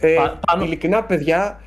Ε, Πα- πάνω- Ειλικρινά, παιδιά,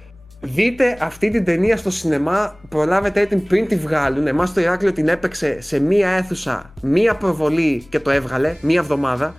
δείτε αυτή την ταινία στο σινεμά. Προλάβετε την πριν τη βγάλουν. Εμάς το Ηράκλειο την έπαιξε σε μία αίθουσα, μία προβολή και το έβγαλε, μία εβδομάδα.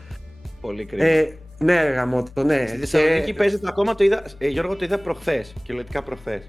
Πολύ κρίμα. Ε, ναι, ρε γαμώτο, ναι. Στη Θεσσαλονίκη Και παίζεται ακόμα το είδα. Ε, Γιώργο το είδα προχθές. Κυριολεκτικά προχθές.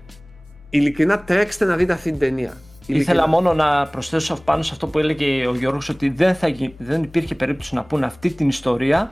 Ειλικρινά, τρέξτε να δείτε αυτή την ταινία. Ήθελα Ειλικρινά. μόνο να προσθέσω πάνω σε αυτό που έλεγε ο Γιώργος ότι δεν, θα, γι- δεν υπήρχε περίπτωση να πούνε αυτή την ιστορία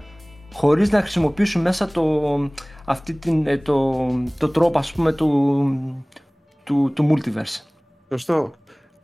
χωρίς να χρησιμοποιήσουν μέσα το, αυτή την, ε, το, το τρόπο ας πούμε του, του, του multiverse. Σωστό.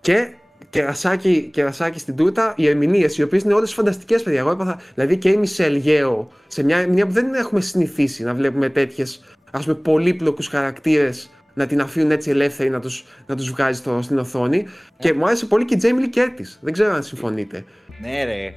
Και κερασάκι, κερασάκι στην τούτα, οι ερμηνείες, οι οποίες είναι όλες φανταστικές, παιδιά. Εγώ έπαθα, δηλαδή και η Μισελ Γέο, σε μια ερμηνεία που δεν έχουμε συνηθίσει να βλέπουμε τέτοιες ας πούμε πολύπλοκους χαρακτήρες να την αφήνουν έτσι ελεύθερη να τους, να τους βγάζει στο, στην οθόνη. Και μου άρεσε πολύ και η Τζέιμι Λι Κέρτις. Δεν ξέρω αν συμφωνείτε. Ναι, ρε.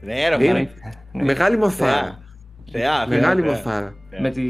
Ναι, ρε. Είναι- μωρέ. Ναι. Μεγάλη μορφάρα. Θεά. Θεά, Μεγάλη θεά, θεά. μορφάρα. με, τη,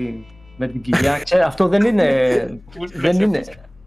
με την κοιλιά. Ξέρε, αυτό δεν είναι. δεν είναι.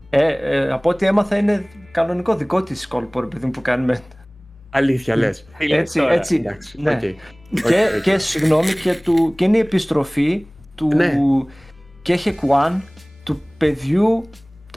Ε, ε, από ό,τι έμαθα είναι κανονικό δικό της κόλπο, ρε παιδί μου, που κάνουμε. Αλήθεια λες. Τι λες Έτσι, τώρα; έτσι. Εντάξει, ναι. οκ. Και, Οκ, οκ. και συγγνώμη, και, του, και είναι η επιστροφή του Ναι. Κέχε Κουάν, του παιδιού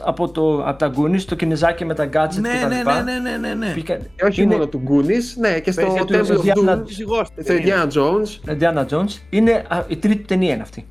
από, το, από τα Goonies, το κινεζάκι με τα gadgets Ναι, και τα ναι, λοιπά. ναι, ναι, ναι, ναι. Μπήκα- Και όχι είναι μόνο του Goonies, ναι, και στο Παίζει Temple του of Indiana Doom, Φυσικός, στο τι είναι. Indiana Jones. Indiana Jones. Είναι α, η τρίτη ταινία είναι αυτή.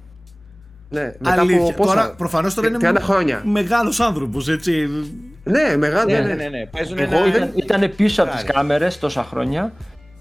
Ναι, μετά Αλήθεια. από πόσα, Τώρα, προφανώς τώρα είναι 30 χρόνια. μεγάλος άνθρωπος, έτσι. Ναι, μεγάλο. Ναι, ναι, ναι, ναι, ναι. Παίζουν Εγώ ένα... δεν- Ήταν πίσω από τις Χάρη. κάμερες τόσα χρόνια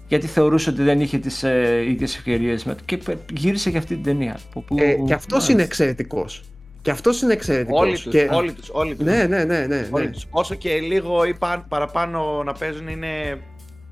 γιατί θεωρούσε ότι δεν είχε τις ε, ίδιες ευκαιρίες με και πε- γύρισε για αυτή την ταινία. που- που- Ε, και αυτός μάλιστα. είναι εξαιρετικός. Και αυτός είναι εξαιρετικός. Όλοι τους, και... όλοι τους, όλοι τους. Ναι, ναι, ναι. ναι, Όλοι ναι. τους. Όσο και λίγο ή παν- παραπάνω να παίζουν είναι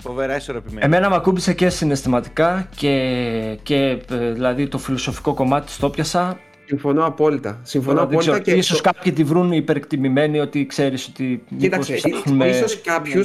φοβερά ισορροπημένοι. Εμένα με ακούμπησε και συναισθηματικά και, και ε, δηλαδή το φιλοσοφικό κομμάτι το πιασα. Συμφωνώ απόλυτα. Συμφωνώ Τώρα δεν απόλυτα ξέρω, και. ίσως το- κάποιοι τη βρουν υπερεκτιμημένη ότι ξέρεις ότι Κοίταξε, μήπως ψάχνουμε- ίσω κάποιου.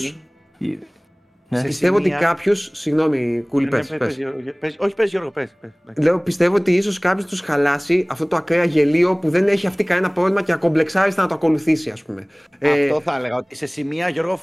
Ναι. Σε Πιστεύω ότι σημεία- κάποιου. Συγγνώμη, Κούλη, Ναι, ναι, πες, πες, πες. πες, Γιώργο, πες. Όχι, πες Γιώργο, πες. πες, πες. Λέω, πιστεύω ότι ίσως κάποιος τους χαλάσει αυτό το ακραία γελίο που δεν έχει αυτή κανένα πρόβλημα και ακομπλεξάριστα να το ακολουθήσει, ας πούμε. Ε, Αυτό θα έλεγα, ότι σε σημεία, Γιώργο,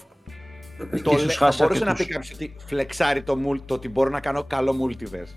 το Ίσως λέ- θα χάσει μπορούσε να πει αρκετούς. κάποιος ότι φλεξάρει το, mul- το ότι μπορώ να κάνω καλό multiverse.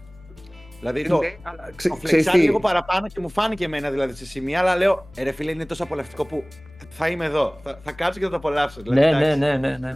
Δηλαδή το, ναι, αλλά ξε- το ξέρεις φλεξάρει τι, λίγο παραπάνω και μου φάνηκε εμένα δηλαδή σε σημεία, αλλά λέω, «Ε, ρε φίλε είναι τόσο απολαυστικό που θα είμαι εδώ, θα, θα κάτσω και θα το απολαύσω. Δηλαδή, Ναι, εντάξει. ναι, ναι, ναι, ναι.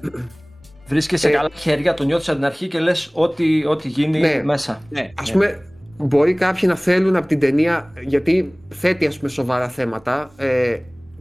Βρίσκεσαι Ε, καλά χέρια, το νιώθεις από την αρχή και λες ό,τι, ό,τι γίνει Ναι. μέσα. Ναι, Ας ναι. πούμε, μπορεί κάποιοι να θέλουν από την ταινία, γιατί θέτει ας πούμε σοβαρά θέματα ε,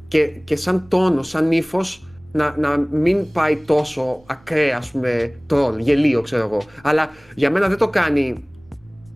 και, και σαν τόνο, σαν ύφος να, να μην πάει τόσο ακραία ας πούμε τρόλ, γελίο ξέρω εγώ. Αλλά για μένα δεν το κάνει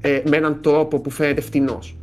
ε, με έναν τρόπο που φαίνεται φτηνός.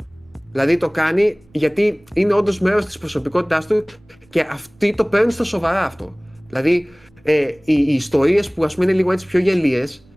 Δηλαδή το κάνει γιατί είναι όντως μέρος της προσωπικότητάς του και αυτοί το παίρνουν στα σοβαρά αυτό. Δηλαδή ε, οι, οι ιστορίες που ας πούμε είναι λίγο έτσι πιο γελίες,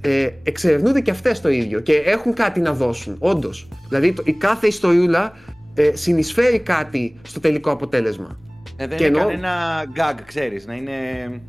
ε, εξερευνούνται και αυτές το ίδιο και έχουν κάτι να δώσουν, όντως. Δηλαδή το, η κάθε ιστοριούλα ε, συνεισφέρει κάτι στο τελικό αποτέλεσμα. Ε, δεν Και είναι ενώ- κανένα gag, ξέρεις, να είναι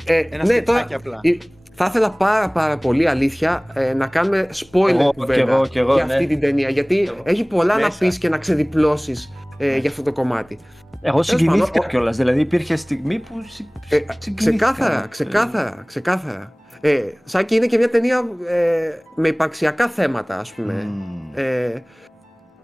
Ε, ένα ναι, σκετσάκι τώρα, απλά. ε, θα ήθελα πάρα πάρα πολύ αλήθεια ε, να κάνουμε spoiler Εγώ, κουβέντα κι εγώ, κι εγώ, για ναι. αυτή την ταινία γιατί έχει πολλά να Μέσα. πεις και να ξεδιπλώσεις ε, για αυτό το κομμάτι. Εγώ συγκινήθηκα πάντων, ο- κιόλας. Δηλαδή υπήρχε στιγμή που συ- Ε, συγκινήθηκα. ξεκάθαρα, ξεκάθαρα, ξεκάθαρα. Ε, Σάκη είναι και μια ταινία ε, με υπαρξιακά θέματα, ας πούμε. Μμμ. Ε,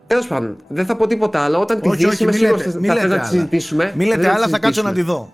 Τέλος πάντων, δεν θα πω τίποτα άλλο. Όταν τη Όχι, δεις όχι, είμαι μη σίγουρος λέτε, ότι μη θα λέτε θες να τη άλλα. συζητήσουμε. Μη λέτε Δεν άλλα, θα κάτσω να τη συζητήσουμε.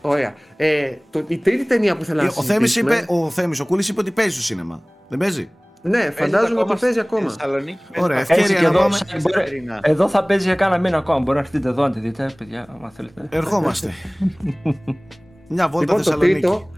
δω. Ωραία. Ε, το, η τρίτη ταινία που θέλω να Ε, Ο Θέμης συζητήσουμε... είπε, ο Θέμης, ο Κούλης είπε ότι παίζει στο σίνεμα. Δεν παίζει; Ναι, φαντάζομαι ότι παίζει στη ακόμα. Θεσσαλονίκη, παίζεις Ωραία, ακόμα. Έτσι ευκαιρία και να εδώ, πάμε. σαν- μπορεί- Καθημερινά. εδώ θα παίζει για κάνα μήνα ακόμα. Μπορεί να έρθετε εδώ να τη δείτε, παιδιά, άμα θέλετε. Ερχόμαστε. Μια βόλτα Λοιπόν, το Θεσσαλονίκη. τρίτο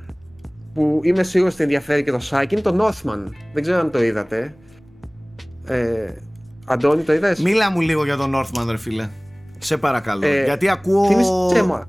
που είμαι σίγουρος ότι ενδιαφέρει και το Σάκη είναι το Northman. Δεν ξέρω αν το είδατε. Ε, Αντώνη, το είδες; Μίλα μου λίγο για τον Northman, ρε φίλε. Σε παρακαλώ. Ε, Γιατί ακούω. Θύμισε μου. πο- ε,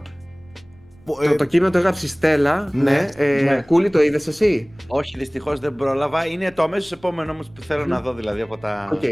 Το, το κείμενο το έγραψε η Στέλλα. ναι, Ναι. Ε, ναι. Κούλη, το είδες εσύ; Όχι, δυστυχώς δεν πρόλαβα. Είναι το αμέσως επόμενο όμως που θέλω να δω δηλαδή από τα... Οκ.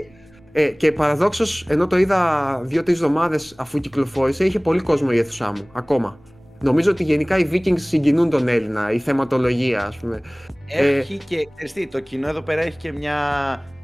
Ε, και παραδόξως, ενώ το είδα δύο-τρεις εβδομάδες αφού κυκλοφόρησε, είχε πολύ κόσμο η αίθουσά μου ακόμα. Νομίζω ότι γενικά οι Vikings συγκινούν τον Έλληνα, η θεματολογία, ας πούμε. Ε, Έχει και, ξέρεις τι, το κοινό εδώ πέρα έχει και μια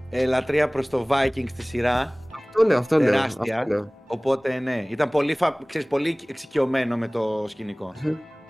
ε, λατρεία προς το Vikings στη σειρά. Αυτό λέω, αυτό λέω. Τεράστια. Αυτό λέω. Οπότε ναι, ήταν πολύ, φα... ξέρεις, πολύ εξοικειωμένο με το σκηνικό.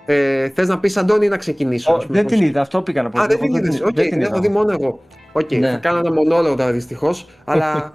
Ε, Θες να πεις, Αντώνη, ή να ξεκινήσω. Ω, ας πούμε, δεν πώς- την είδα, αυτό πήγα να πω. Α, δεν Εγώ την είδες. Οκ, δεν την την έχω είδα. δει μόνο εγώ. Οκ, Ναι. θα κάνω ένα μονόλογο τώρα δυστυχώς. αλλά.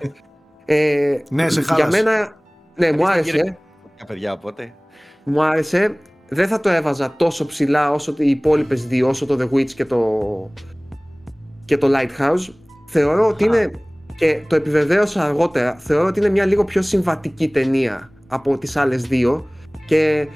Ε, Ναι, σε για χάλασε. μένα. Ναι, μου άρεσε. Τα παιδιά, οπότε. Μου άρεσε. Δεν θα το έβαζα τόσο ψηλά όσο οι υπόλοιπες δύο, όσο το The Witch και το, και το Lighthouse. Θεωρώ ότι είναι, και το επιβεβαίωσα αργότερα, θεωρώ ότι είναι μια λίγο πιο συμβατική ταινία από τις άλλες δύο και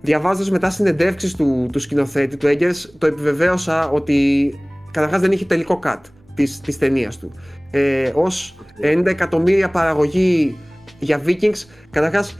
διαβάζοντας μετά συνεντεύξεις του, του σκηνοθέτη, του Eggers, το επιβεβαίωσα ότι καταρχάς δεν είχε τελικό cut της, της ταινίας του. Ε, ως 90 εκατομμύρια παραγωγή για Vikings, καταρχάς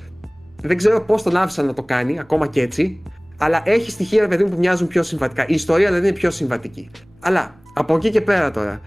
δεν ξέρω πώς τον άφησαν να το κάνει, ακόμα και έτσι. Αλλά έχει στοιχεία, ρε παιδί μου, που μοιάζουν πιο συμβατικά. Η ιστορία δηλαδή είναι πιο συμβατική. Αλλά από εκεί και πέρα τώρα,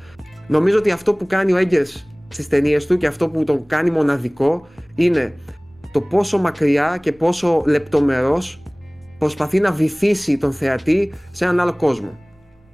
νομίζω ότι αυτό που κάνει ο Έγκερς στις ταινίες του και αυτό που τον κάνει μοναδικό είναι το πόσο μακριά και πόσο λεπτομερός προσπαθεί να βυθίσει τον θεατή σε έναν άλλο κόσμο.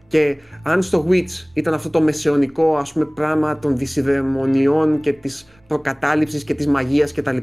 Και αν στο Witch ήταν αυτό το μεσαιωνικό ας πούμε πράγμα των δυσιδαιμονιών και της προκατάληψης και της μαγείας κτλ.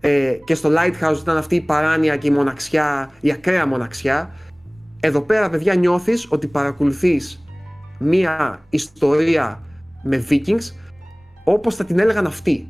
Ε, και στο Lighthouse ήταν αυτή η παράνοια και η μοναξιά, η ακραία μοναξιά. Εδώ πέρα παιδιά νιώθεις ότι παρακολουθείς μία ιστορία με Vikings όπως θα την έλεγαν αυτοί.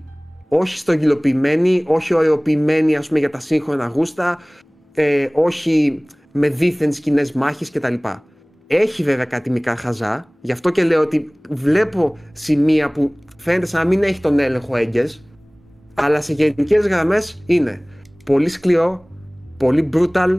Όχι στρογγυλοποιημένη, όχι ωρεοποιημένη ας πούμε για τα σύγχρονα γούστα, ε, όχι με δίθεν σκηνές μάχης κτλ. Έχει βέβαια κάτι μικρά χαζά, γι' αυτό και λέω ότι βλέπω σημεία που φαίνεται σαν να μην έχει τον έλεγχο έγκες, αλλά σε γενικές γραμμές είναι πολύ σκληρό, πολύ brutal,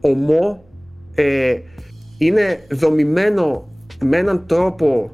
ομό, ε, είναι δομημένο με έναν τρόπο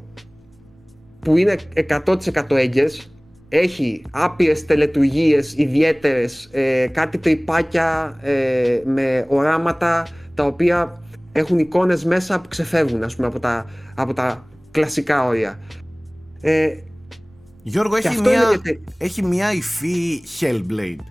που είναι 100% έγκες, έχει άπειρες τελετουργίες ιδιαίτερες, ε, κάτι τρυπάκια ε, με οράματα τα οποία έχουν εικόνες μέσα που ξεφεύγουν ας πούμε, από, τα, από τα κλασικά όρια. Ε, Γιώργο, και έχει αυτό μια, είναι και- έχει μια υφή Hellblade.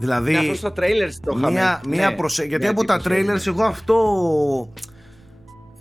Δηλαδή, Ναι, αυτό στο trailers το είχαμε. μια, μια Ναι, προσε... Γιατί μια από τα εντύπωση, trailers ναι. εγώ αυτό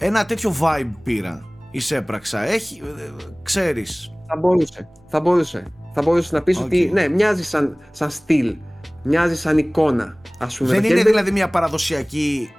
ένα τέτοιο vibe πήρα. Εισέπραξα. Έχει, ε, ξέρεις, Θα μπορούσε. Θα μπορούσε. Θα μπορούσε να πεις Οκ. ότι ναι, μοιάζει σαν, σαν στυλ. Μοιάζει σαν εικόνα. Ας πούμε. δεν Το είναι Hellblade- δηλαδή μια παραδοσιακή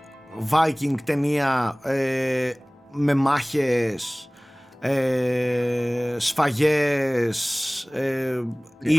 Viking ταινία ε, με μάχες, ε, σφαγές, ε,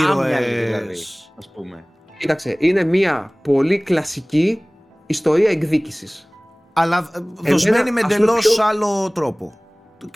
Άμυαλη, δηλαδή, ήρωες. ας πούμε. Κοίταξε, είναι μια πολύ κλασική ιστορία εκδίκησης. Αλλά ε, δοσμένη με ας πούμε, εντελώς πιο- άλλο τρόπο.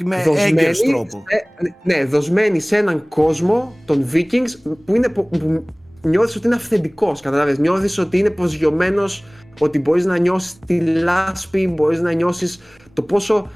Με Δοσμένη έγκαιρος τρόπο. σε- ναι, δοσμένη σε έναν κόσμο των Vikings που, είναι, που, που νιώθεις ότι είναι αυθεντικός, καταλάβες. Νιώθεις ότι είναι προσγειωμένος, ότι μπορείς να νιώσεις τη λάσπη, μπορείς να νιώσεις το πόσο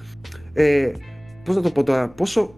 ε, πώς να το πω τώρα, πόσο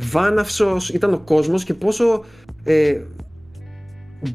βάναυσος ήταν ο κόσμος και πόσο ε,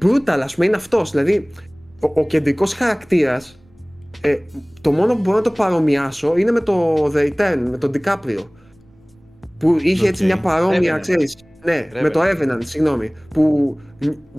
brutal ας πούμε είναι αυτός. Δηλαδή ο, ο κεντρικός χαρακτήρας ε, το μόνο που μπορώ να το παρομοιάσω είναι με το The Return, με τον DiCaprio. Που είχε έτσι Οκ. μια παρόμοια, Revenant. ξέρεις. Ναι, με το Revenant, συγγνώμη. Που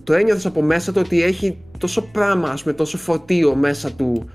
το ένιωθες από μέσα του ότι έχει τόσο πράγμα, ας πούμε, τόση φωτιά μέσα του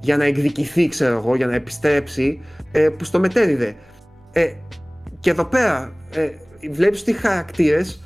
για να εκδικηθεί, ξέρω εγώ, για να επιστρέψει, ε, που σ' το μετέδιδε. Ε, και εδώ πέρα ε, βλέπεις ότι οι χαρακτήρες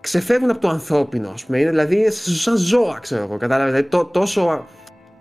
ξεφεύγουν από το ανθρώπινο, ας πούμε. Είναι, δηλαδή είναι σαν ζώα, ξέρω εγώ, κατάλαβες. Δηλαδή, τό- τόσο,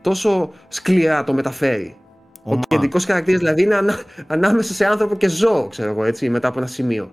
τόσο σκληρά το μεταφέρει. Ο Ομά. κεντρικός χαρακτήρας δηλαδή είναι ανά- ανάμεσα σε άνθρωπο και ζώο, ξέρω εγώ, έτσι, μετά από ένα σημείο.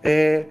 Ε,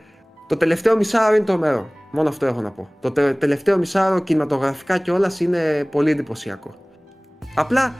το τελευταίο μισάωρο είναι τρομερό. Μόνο αυτό έχω να πω. Το τε- τελευταίο μισάωρο κινηματογραφικά κιόλα είναι πολύ εντυπωσιακό. Απλά,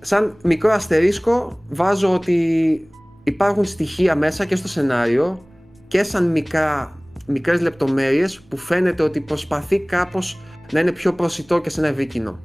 σαν μικρό αστερίσκο, βάζω ότι υπάρχουν στοιχεία μέσα και στο σενάριο και σαν μικρά, μικρές λεπτομέρειες που φαίνεται ότι προσπαθεί κάπως να είναι πιο προσιτό και σε ένα ευρύ κοινό.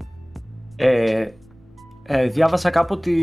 Ε, ε, διάβασα κάπου ότι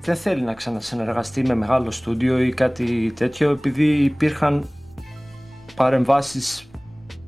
δεν θέλει να ξανασυνεργαστεί με μεγάλο στούντιο ή κάτι τέτοιο επειδή υπήρχαν παρεμβάσεις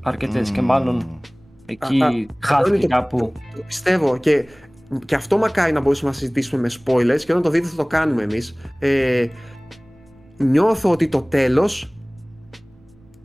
αρκετές και μάλλον εκεί Α, α, αυτό είναι χάθηκε το- κάπου. Το πιστεύω και, και αυτό μακάρι να μπορούσαμε να συζητήσουμε με spoilers και όταν το δείτε θα το κάνουμε εμείς. Ε, νιώθω ότι το τέλος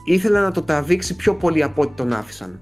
ήθελα να το τραβήξει πιο πολύ από ό,τι τον άφησαν.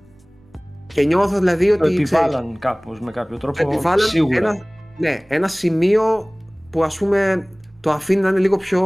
Και νιώθω δηλαδή Το ότι... ξέρεις, επιβάλλαν κάπως με κάποιο τρόπο επιβάλλαν σίγουρα. Ένα, ναι, ένα σημείο που ας πούμε το αφήνει να είναι λίγο πιο...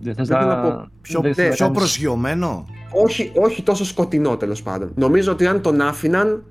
Δεν θες δεν θέλω να... να πω Πιο, δεν θες να πιο κάνεις- προσγειωμένο. όχι, όχι τόσο σκοτεινό τέλος πάντων. Νομίζω ότι αν τον άφηναν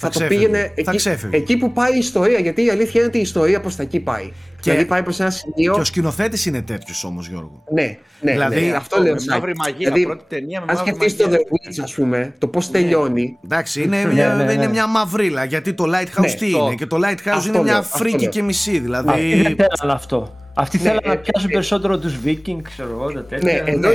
θα, το ξέφευγε. πήγαινε Θα εκεί, ξέφευγε. εκεί που πάει η ιστορία. Γιατί η αλήθεια είναι ότι η ιστορία προς τα εκεί πάει. Δηλαδή πάει προς ένα σημείο. Και ο σκηνοθέτης είναι τέτοιος όμως, Γιώργο. Ναι, ναι, Δηλαδή, ναι, αυτό λέω. με Σάκη. μαύρη μαγεία, Δηλαδή, πρώτη ταινία με αν μαύρη σκεφτείς το The μαγεία. Witch, ας πούμε, το πώς τελειώνει. Εντάξει, είναι, Ναι, μια, ναι, ναι. είναι μια μαυρίλα. Γιατί το Lighthouse Ναι, τι το- είναι; Και το Lighthouse αυτό είναι μια λέω, αυτό φρίκη λέω. και μισή. Αυτοί Δηλαδή. δεν θέλαν αυτό. Αυτοί Ναι, θέλαν ε, να πιάσουν ε, περισσότερο τους Vikings, ξέρω εγώ, τα Ναι, τέτοια. εδώ ναι.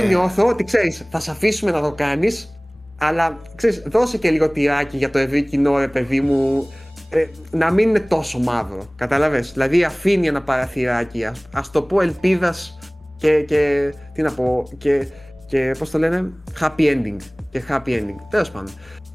νιώθω ότι ξέρεις, θα σε αφήσουμε να το κάνεις, αλλά ξέρεις, δώσε και λίγο τυράκι για το ευρύ κοινό, ρε παιδί μου. ε, να μην είναι τόσο μαύρο. Κατάλαβες. Δηλαδή αφήνει ένα παραθυράκι, ας, ας το πω ελπίδας και, και τι να πω, και, και πώς το λένε, happy ending. Και happy ending. Τέλος πάντων.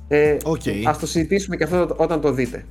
Ε, Οκ. Ας το συζητήσουμε και αυτό όταν το δείτε.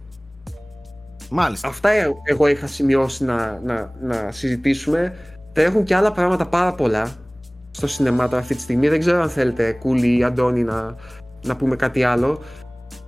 Μάλιστα. Αυτά ε- εγώ είχα σημειώσει να, να, να συζητήσουμε. Τρέχουν και άλλα πράγματα πάρα πολλά στο σινεμά τώρα αυτή τη στιγμή. Δεν ξέρω αν θέλετε, Κούλη ή Αντώνη, να, να πούμε κάτι άλλο.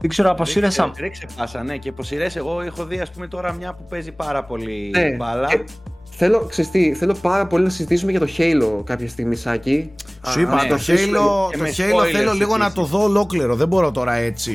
Δεν ξέρω, από σειρές Ρίξε- Ρίξε πάσα, ναι. Και από σειρές εγώ έχω δει, ας πούμε, τώρα μια που παίζει πάρα πολύ Ναι, μπάλα. και θέλω, ξέρεις τι, θέλω πάρα πολύ να συζητήσουμε για το Halo κάποια στιγμή, Σάκη. Σου Α, είπα, ναι, το αφήσουμε Halo, και το με Halo spoilers θέλω λίγο να επίσης. το δω ολόκληρο. Δεν μπορώ τώρα έτσι.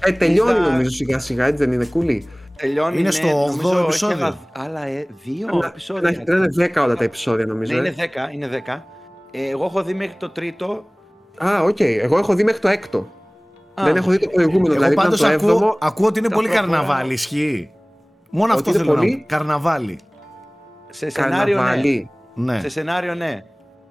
Ε, τελειώνει Είδα- νομίζω σιγά σιγά, έτσι δεν είναι Κούλη. Τελειώνει, ναι, Είναι στο νομίζω, όγδοο έχει επεισόδιο. άλλα- Άλλα ε, δύο Να, επεισόδια. να, να είναι 10 όλα τα επεισόδια νομίζω. Ναι, ε. είναι 10, είναι 10. Ε, εγώ έχω δει μέχρι το τρίτο. Α, οκ. Εγώ έχω δει μέχρι το έκτο. Α, δεν έχω δει το προηγούμενο, Εγώ δηλαδή ήταν πάντως το ακούω, έβδομο. ακούω ότι είναι τα πολύ προχωράμε. καρναβάλι. Ισχύει. Μόνο Ότι αυτό είναι θέλω να πολύ; πω. Καρναβάλι. Σε σενάριο, ναι. Καρναβάλι. Ναι. Σε σενάριο, ναι.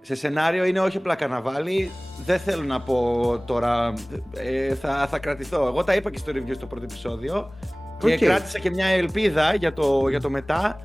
Σε σενάριο είναι όχι απλά καρναβάλι. Δεν θέλω να πω τώρα. Ε, θα, θα κρατηθώ. Εγώ τα είπα και στο review στο πρώτο επεισόδιο. Και Οκ. κράτησα και μια ελπίδα για το, για το μετά.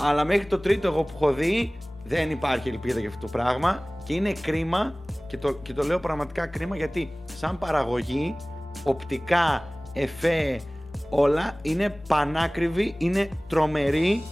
Αλλά μέχρι το τρίτο εγώ που έχω δει δεν υπάρχει ελπίδα για αυτό το πράγμα. Και είναι κρίμα. Και το, και το λέω πραγματικά κρίμα γιατί σαν παραγωγή, οπτικά, εφέ, όλα είναι πανάκριβη, είναι τρομερή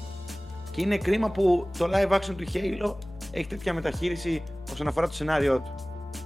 και είναι κρίμα που το live action του Halo έχει τέτοια μεταχείριση όσον αφορά το σενάριό του.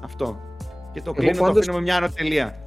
Αυτό. Και το κλείνω, πάντως- το αφήνω με μια ανωτελεία.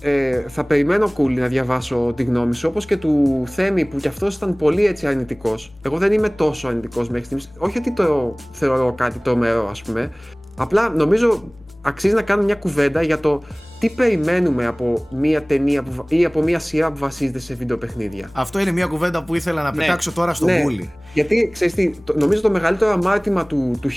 Ε, θα περιμένω Κούλη να διαβάσω τη γνώμη σου, όπως και του Θέμη που κι αυτός ήταν πολύ έτσι αρνητικός. Εγώ δεν είμαι τόσο αρνητικός μέχρι στιγμής. Όχι ότι το θεωρώ κάτι τρομερό ας πούμε. Απλά νομίζω αξίζει να κάνουμε μια κουβέντα για το τι περιμένουμε από μια ταινία που, βα- ή από μια σειρά που βασίζεται σε βιντεοπαιχνίδια. Αυτό είναι μια κουβέντα που ήθελα να Ναι. πετάξω τώρα στο Ναι. Βούλι. Γιατί ξέρεις τι, το- νομίζω το μεγαλύτερο αμάρτημα του, του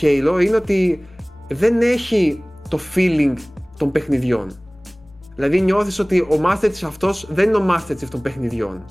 Halo είναι ότι δεν έχει το feeling των παιχνιδιών. Δηλαδή νιώθεις ότι ο Master Chief αυτός δεν είναι ο Master Chief των παιχνιδιών.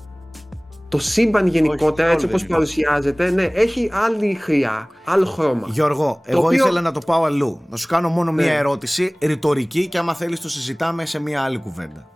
Το σύμπαν γενικότερα, Όχι, έτσι όλο όπως δεν είναι. παρουσιάζεται, ναι, έχει άλλη χρειά, άλλο χρώμα. Γιώργο, εγώ οποίο- ήθελα να το πάω αλλού. Να σου κάνω μόνο μία Ναι. ερώτηση, ρητορική και άμα θέλεις το συζητάμε σε μία άλλη κουβέντα.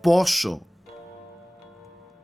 Πόσο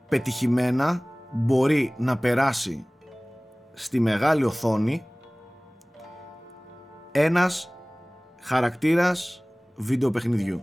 πετυχημένα μπορεί να περάσει στη μεγάλη οθόνη ένας χαρακτήρας βίντεο παιχνιδιού.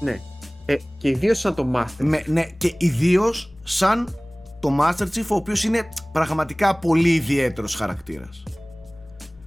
Ναι. Ε, και ιδίω σαν το Master. Με, ναι, και ιδίω σαν το Master Chief, ο οποίος είναι πραγματικά πολύ ιδιαίτερος χαρακτήρας.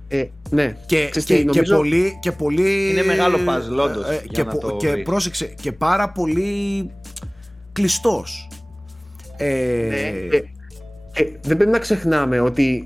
Ε, ναι. Και, Ξέρεις και, τι, νομίζω- και, πολύ, και πολύ. Είναι μεγάλο puzzle, όντως, ε, για και, να πο- το και βρεις. πρόσεξε, και πάρα πολύ κλειστός. Ε, Ναι, ε, ε, δεν πρέπει να ξεχνάμε ότι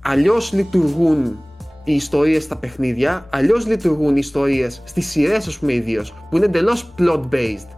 αλλιώς λειτουργούν οι ιστορίες στα παιχνίδια, αλλιώς λειτουργούν οι ιστορίες στις σειρές, ας πούμε, ιδίως, που είναι εντελώς plot-based.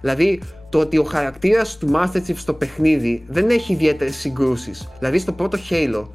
Δηλαδή, το ότι ο χαρακτήρας του Master Chief στο παιχνίδι δεν έχει ιδιαίτερες συγκρούσεις. Δηλαδή, στο πρώτο Halo,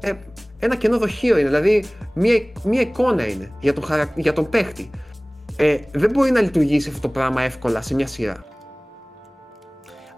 ε, ένα κενό δοχείο είναι, δηλαδή, μία, μία εικόνα είναι για τον, χαρακ... για τον παίχτη. Ε, δεν μπορεί να λειτουργήσει αυτό το πράγμα εύκολα σε μια σειρά.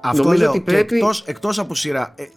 αυτό νομίζω λέω. ότι και πρέπει- εκτός, εκτός από σειρά. Ε, ε, ε,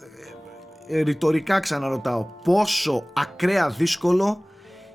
ρητορικά ξαναρωτάω. Πόσο ακραία δύσκολο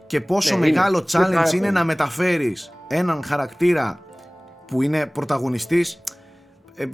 και πόσο Ναι, είναι. μεγάλο Είναι πάρα challenge είναι πολύ. να μεταφέρεις έναν χαρακτήρα που είναι πρωταγωνιστής ε, ε, ε,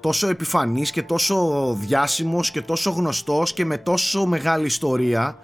τόσο επιφανής και τόσο διάσημος και τόσο γνωστός και με τόσο μεγάλη ιστορία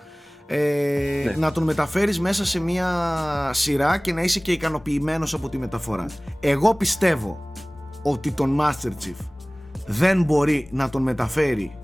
ε, Ναι. να τον μεταφέρεις μέσα σε μια σειρά και να είσαι και ικανοποιημένος από τη μεταφορά. Εγώ πιστεύω ότι τον Master Chief δεν μπορεί να τον μεταφέρει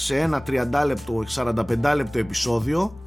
σε ένα 30 λεπτό, 45 λεπτό επεισόδιο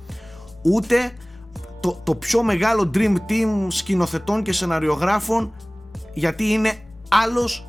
ούτε το, το πιο μεγάλο dream team σκηνοθετών και σεναριογράφων γιατί είναι άλλος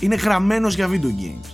είναι γραμμένος για video games.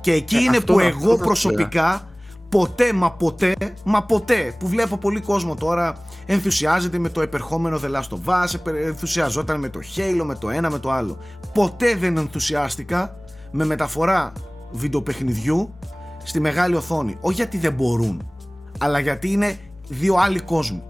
Και εκεί Ε, είναι αυτό- που αυτό εγώ θα προσωπικά ποτέ μα ποτέ μα ποτέ που βλέπω πολύ κόσμο τώρα ενθουσιάζεται με το επερχόμενο The Last of Us επε- ενθουσιαζόταν με το Halo με το ένα με το άλλο. Ποτέ δεν ενθουσιάστηκα με μεταφορά βιντεοπαιχνιδιού στη μεγάλη οθόνη όχι γιατί δεν μπορούν αλλά γιατί είναι δύο άλλοι κόσμοι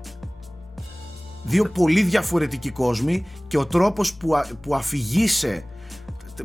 δύο πολύ διαφορετικοί κόσμοι και ο τρόπος που, α- που αφηγείσαι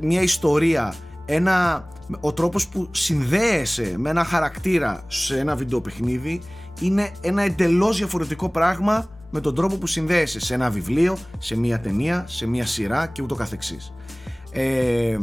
μια ιστορία ένα, ο τρόπος που συνδέεσαι με ένα χαρακτήρα σε ένα βιντεοπαιχνίδι είναι ένα εντελώς διαφορετικό πράγμα με τον τρόπο που συνδέεσαι σε ένα βιβλίο, σε μια ταινία, σε μια σειρά και ούτω καθεξής. Ε,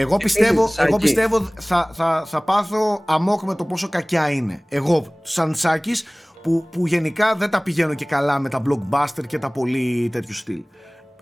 εγώ πιστεύω, Επίσης, εγώ Σάκη. πιστεύω θα, θα, θα πάθω αμόκ με το πόσο κακιά είναι. Εγώ, σαν Σάκης, που, που γενικά δεν τα πηγαίνω και καλά με τα blockbuster και τα πολύ τέτοιου στυλ.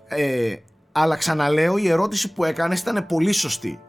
Ε, αλλά ξαναλέω, η ερώτηση που έκανες ήταν πολύ σωστή.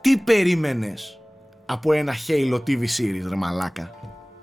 Τι περίμενες από ένα Halo TV series, ρε μαλάκα;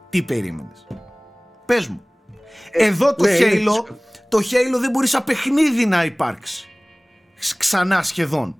Τι περίμενες; Πες μου. Εδώ το ναι, είναι Halo, δύσκολο. το Halo δεν μπορεί σαν παιχνίδι να υπάρξει. Σ- Ξανά σχεδόν.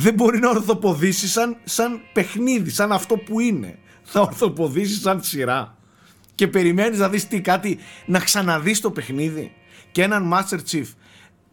Δεν μπορεί να ορθοποδήσει σαν, σαν παιχνίδι, σαν αυτό που είναι. Θα ορθοποδήσει σαν σειρά. Και περιμένεις να δεις τι κάτι, να ξαναδείς το παιχνίδι. Και έναν Master Chief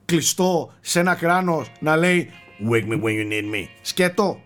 κλειστό σε ένα κράνος να λέει Wake me when you need me. Σκέτο.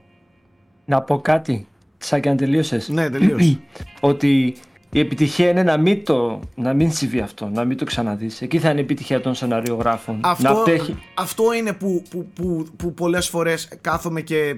Να πω κάτι, σαν και αν τελείωσες. Ναι, τελείωσε. ότι η επιτυχία είναι να μην, το, να μην συμβεί αυτό, να μην το ξαναδείς. Εκεί θα είναι η επιτυχία των σεναριογράφων. Να αυτό, απέχει. αυτό είναι που, που, που, που πολλές φορές κάθομαι και ε,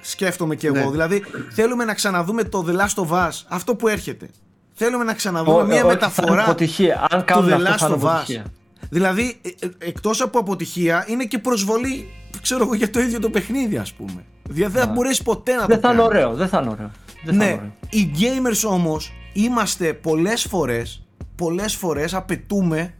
σκέφτομαι και εγώ. Ναι. Δηλαδή θέλουμε να ξαναδούμε το The Last of Us, αυτό που έρχεται. Θέλουμε να ξαναδούμε Ω- μια όχι, θα είναι μεταφορά αποτυχία. Αν του κάνουν The αυτό θα Last είναι of Us. αποτυχία. Δηλαδή, ε, ε, εκτός από αποτυχία, είναι και προσβολή, ξέρω εγώ, για το ίδιο το παιχνίδι, ας πούμε. Δηλαδή, δεν θα μπορέσει ποτέ να Δεν το θα είναι κάνεις. ωραίο, δεν θα είναι ωραίο. Δεν θα είναι Ναι, ωραίο. οι gamers όμως είμαστε πολλές φορές, πολλές φορές απαιτούμε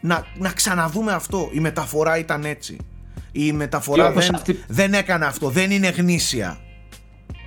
να, να ξαναδούμε αυτό. Η μεταφορά ήταν έτσι. Η μεταφορά Και όπως δεν, αυτή- δεν έκανε αυτό, δεν είναι γνήσια.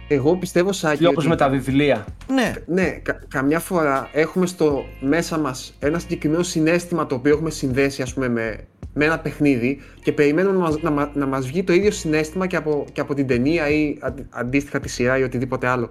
Εγώ πιστεύω, Σάκη, Και όπως ότι με τα βιβλία. Ναι, Ναι, κα- καμιά φορά έχουμε στο μέσα μας ένα συγκεκριμένο συνέστημα το οποίο έχουμε συνδέσει ας πούμε με, με ένα παιχνίδι και περιμένουμε να μας, να, μα- να μας βγει το ίδιο συνέστημα και από, και από την ταινία ή αντι- αντίστοιχα τη σειρά ή οτιδήποτε άλλο.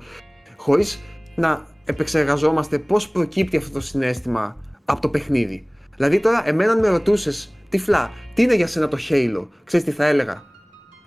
Χωρίς να επεξεργαζόμαστε πώς προκύπτει αυτό το συνέστημα από το παιχνίδι. Δηλαδή τώρα εμένα αν με ρωτούσες τυφλά, τι είναι για σένα το Halo, ξέρεις τι θα έλεγα;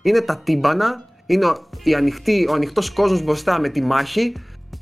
Είναι τα τύμπανα, είναι ο, η ανοιχτή, ο ανοιχτός κόσμος μπροστά με τη μάχη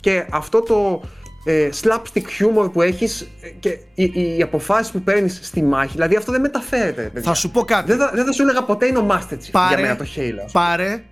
και αυτό το ε, slapstick humor που έχεις ε, και οι, οι, οι αποφάσεις που παίρνεις στη μάχη, δηλαδή αυτό δεν μεταφέρεται. παιδιά. θα σου πω κάτι. Δεν θα, δεν θα σου έλεγα ποτέ είναι ο Master Chief για Πάρε, μένα το Halo. πάρε,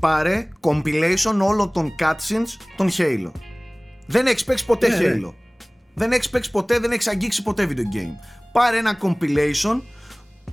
πάρε compilation όλων των cutscenes των Halo. Δεν έχεις παίξει ποτέ Ναι, ναι. Halo. Δεν έχεις παίξει ποτέ, δεν έχεις αγγίξει ποτέ video game. Πάρε ένα compilation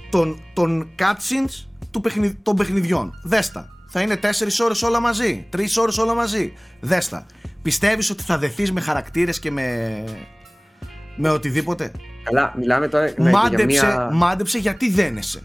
των, των cutscenes του παιχνι, των παιχνιδιών. Δέστα. Θα είναι 4 ώρες όλα μαζί, 3 ώρες όλα μαζί. Δέστα. Πιστεύεις ότι θα δεθείς με χαρακτήρες και με, με οτιδήποτε; Καλά, μιλάμε τώρα ναι, μάντεψε, για μια... μάντεψε γιατί δένεσαι.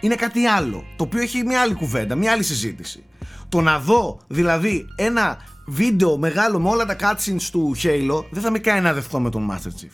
Είναι κάτι άλλο, το οποίο έχει μια άλλη κουβέντα, μια άλλη συζήτηση. Το να δω δηλαδή ένα βίντεο μεγάλο με όλα τα cutscenes του Halo δεν θα με κάνει να δεχθώ με τον Master Chief.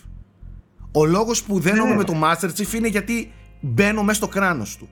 Ο λόγος που δένομαι Ναι. με τον Master Chief είναι γιατί μπαίνω μέσα στο κράνος του.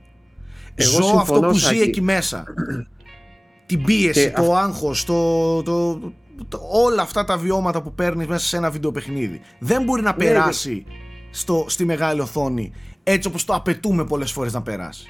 Εγώ Ζω αυτό συμφωνώ, που ζει Σάκη. εκεί μέσα. Την πίεση, Και το άγχος, το, το, το- όλα αυτά τα βιώματα που παίρνεις μέσα σε ένα βίντεο παιχνίδι. Δεν μπορεί να Ναι, περάσει στο, στη μεγάλη οθόνη έτσι όπως το απαιτούμε πολλές φορές να περάσει.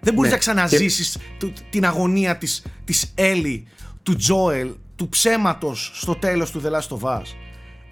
Δεν μπορείς Ναι, να ξαναζήσεις του- την αγωνία της, της Έλλη, του Τζόελ, του ψέματος στο τέλος του The Last of Us.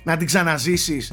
Να την ξαναζήσεις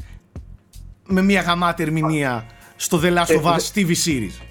με μια γαμάτη ερμηνεία στο The Last Ε, of Us δε- TV series.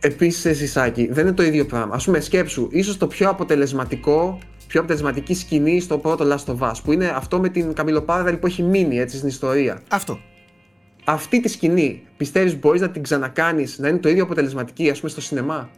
Επίσης, Σισάκη, δεν είναι το ίδιο πράγμα. Α πούμε, σκέψου, ίσως το πιο αποτελεσματικό, πιο αποτελεσματική σκηνή στο πρώτο Last of Us, που είναι αυτό με την καμιλοπάρδαλη που έχει μείνει έτσι στην ιστορία. Αυτό. Αυτή τη σκηνή πιστεύεις μπορείς να την ξανακάνεις να είναι το ίδιο αποτελεσματική, ας πούμε, στο σινεμά;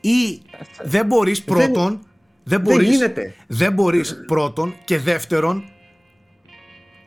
Ή δεν μπορείς πρώτον, δεν μπορείς, γίνεται. δεν μπορείς πρώτον και δεύτερον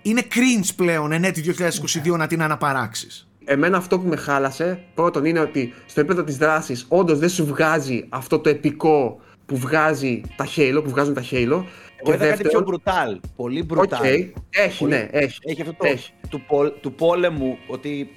είναι cringe πλέον εν έτη 2022 να την αναπαράξεις. Εμένα αυτό που με χάλασε, πρώτον είναι ότι στο επίπεδο της δράσης όντως δεν σου βγάζει αυτό το επικό που βγάζει τα Halo, που βγάζουν τα Halo. Εγώ είδα κάτι πιο brutal. Πολύ brutal. Οκ, έχει, Πολύ- ναι, έχει. Έχει αυτό το, Έχει. Του, πόλ- του πόλεμου ότι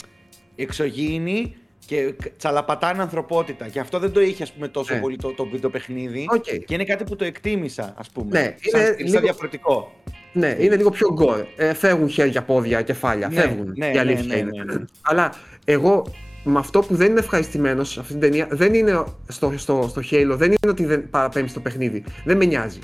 εξωγήινοι και τσαλαπατάνε ανθρωπότητα. Και αυτό δεν το είχε ας πούμε, τόσο Ναι. πολύ το, το βίντεο παιχνίδι. Οκ. Και είναι κάτι που το εκτίμησα, ας πούμε. Ναι, σαν, είναι σαν λίγο- διαφορετικό. Ναι, είναι λίγο πιο gore. Ε, φεύγουν χέρια, πόδια, κεφάλια. Ναι, φεύγουν. ναι, η ναι, αλήθεια ναι, είναι. ναι, ναι. Αλλά εγώ με αυτό που δεν είναι ευχαριστημένος σε αυτή την ταινία δεν είναι στο, στο, στο Halo, δεν είναι ότι δεν παραπέμπει στο παιχνίδι. Δεν με νοιάζει.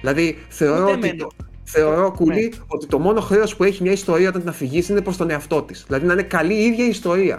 Δηλαδή θεωρώ Ούτε ότι. εμένα. Το, θεωρώ, Ναι. κουλή, ότι το μόνο χρέος που έχει μια ιστορία όταν την αφηγήσει είναι προς τον εαυτό της. Δηλαδή να είναι καλή η ίδια η ιστορία.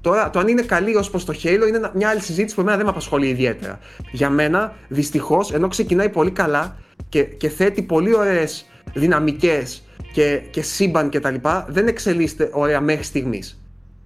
Τώρα, το αν είναι καλή ως προς το Halo είναι ένα- μια άλλη συζήτηση που εμένα δεν με απασχολεί ιδιαίτερα. Για μένα, δυστυχώς, ενώ ξεκινάει πολύ καλά και, και θέτει πολύ ωραίες δυναμικές και, και σύμπαν κτλ., δεν εξελίσσεται ωραία μέχρι στιγμής.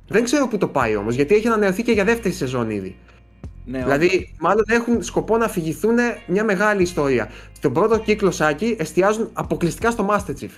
Δεν ξέρω πού το πάει όμως, γιατί έχει ανανεωθεί και για δεύτερη σεζόν ήδη. Ναι, Δηλαδή, μάλλον έχουν σκοπό να αφηγηθούν μια μεγάλη ιστορία. Στον πρώτο κύκλο Σάκη εστιάζουν αποκλειστικά στο Master Chief.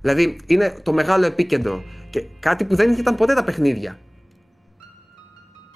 Δηλαδή, είναι το μεγάλο επίκεντρο. Και κάτι που δεν ήταν ποτέ τα παιχνίδια.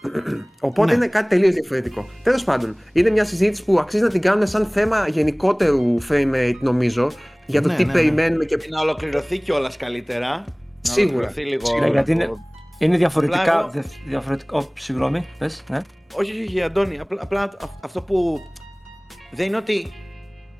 Οπότε Ναι. είναι κάτι τελείως διαφορετικό. Τέλος πάντων, είναι μια συζήτηση που αξίζει να την κάνουμε σαν θέμα γενικότερου frame rate, νομίζω, για το Ναι, τι ναι, ναι. περιμένουμε και. Να ολοκληρωθεί κιόλας καλύτερα. Σίγουρα. Να ολοκληρωθεί λίγο. Σίγουρα, γιατί είναι, το- είναι διαφορετικά. Απλά εγώ- δε- διαφορετικά oh, συγγνώμη, πες, ναι. Όχι, όχι, όχι, Αντώνη. Απλά, απλά αυ- αυτό που δεν είναι ότι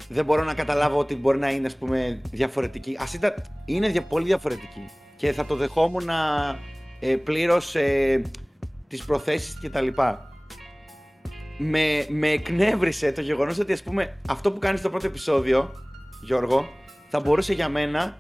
δεν μπορώ να καταλάβω ότι μπορεί να είναι ας πούμε διαφορετική. Ας ήταν, είναι δια, πολύ διαφορετική και θα το δεχόμουν ε, πλήρως ε, τις προθέσεις και τα λοιπά. Με, με εκνεύρισε το γεγονός ότι ας πούμε αυτό που κάνεις στο πρώτο επεισόδιο, Γιώργο, θα μπορούσε για μένα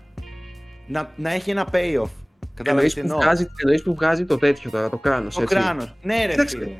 να, να έχει ένα payoff. Κατάλαβες Εννοείς τι που, εννοώ; βγάζει, εννοείς που βγάζει το τέτοιο τώρα, το κράνος. Το κράνος. Ναι ρε Κοίταξε, φίλε.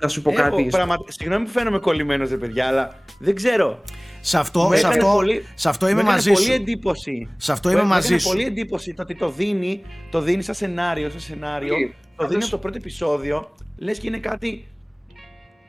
Να σου πω Έχω κάτι. πραγμα- Συγγνώμη που φαίνομαι κολλημένος ρε παιδιά, αλλά δεν ξέρω. Σε αυτό, Μου σε έκανε αυτό, πολύ- σε αυτό Μου είμαι έκανε μαζί πολύ σου. εντύπωση. Σε αυτό Μου είμαι έκανε μαζί σου. πολύ εντύπωση το ότι το δίνει, το δίνει σαν σενάριο, σαν σενάριο. Πολύ. Το δίνει Πάντως- από το πρώτο επεισόδιο. Λες και είναι κάτι...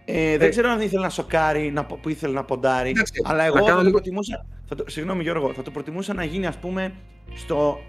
Ε, δεν Ε, ξέρω αν ήθελε να σοκάρει, να, που ήθελε να ποντάρει. Εντάξει, αλλά να εγώ κάνω θα το λίγο- προτιμούσα. Θα το, συγγνώμη Γιώργο, θα το προτιμούσα να γίνει ας πούμε στο.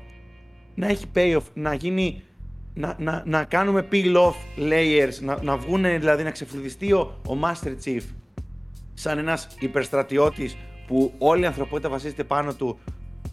να έχει payoff, να γίνει. Να, να, να κάνουμε peel off layers, να, να βγουν δηλαδή να ξεφλουδιστεί ο, ο Master Chief σαν ένας υπερστρατιώτης που όλη η ανθρωπότητα βασίζεται πάνω του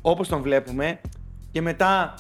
όπως τον βλέπουμε και μετά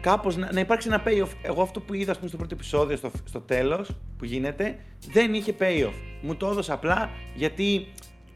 κάπως να, να υπάρξει ένα payoff. Εγώ αυτό που είδα ας πούμε, στο πρώτο επεισόδιο, στο, στο τέλος που γίνεται, δεν είχε payoff. Μου το έδωσε απλά γιατί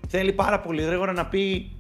θέλει πάρα πολύ γρήγορα να πει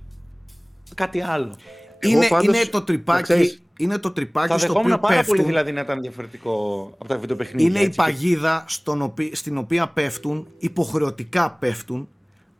κάτι άλλο. Εγώ Είναι, πάντως, είναι το να τρυπάκι, ξέρεις, είναι το τρυπάκι Θα στο δεχόμουν οποίο πάρα πέφτουν. πολύ δηλαδή να ήταν διαφορετικό από τα βιντεοπαιχνίδια. είναι η έτσι, και- παγίδα στον οπί- στην οποία πέφτουν, υποχρεωτικά πέφτουν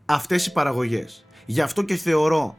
αυτές οι παραγωγές. Γι' αυτό και θεωρώ,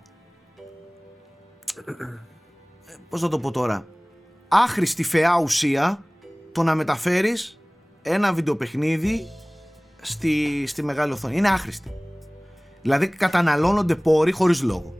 ε, πώς να το πω τώρα, άχρηστη φαιά ουσία το να μεταφέρεις ένα βιντεοπαιχνίδι στη, στη μεγάλη οθόνη. Είναι άχρηστη. Δηλαδή καταναλώνονται πόροι χωρίς λόγο.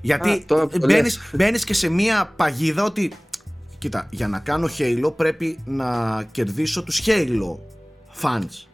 Γιατί Α, τώρα που το μπαίνεις, λες. μπαίνεις και σε μία παγίδα ότι Κοίτα, για να κάνω Halo πρέπει να κερδίσω τους Halo fans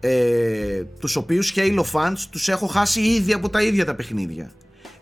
ε, τους οποίους Halo fans τους έχω χάσει ήδη από τα ίδια τα παιχνίδια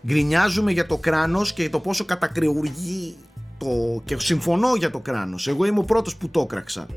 γκρινιάζουμε για το κράνος και το πόσο κατακριουργεί το... και συμφωνώ για το κράνος εγώ είμαι ο πρώτος που το έκραξα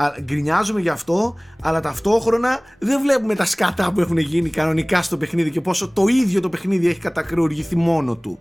Α, γκρινιάζουμε γι' αυτό, αλλά ταυτόχρονα δεν βλέπουμε τα σκάτα που έχουν γίνει κανονικά στο παιχνίδι και πόσο το ίδιο το παιχνίδι έχει κατακριουργηθεί μόνο του.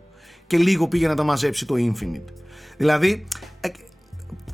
Και λίγο πήγε να τα μαζέψει το Infinite. Δηλαδή, ε,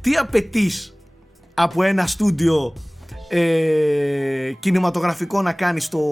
τι απαιτείς από ένα στούντιο ε, κινηματογραφικό να κάνεις στο,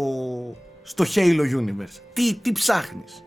στο Halo Universe; Τι, τι ψάχνεις;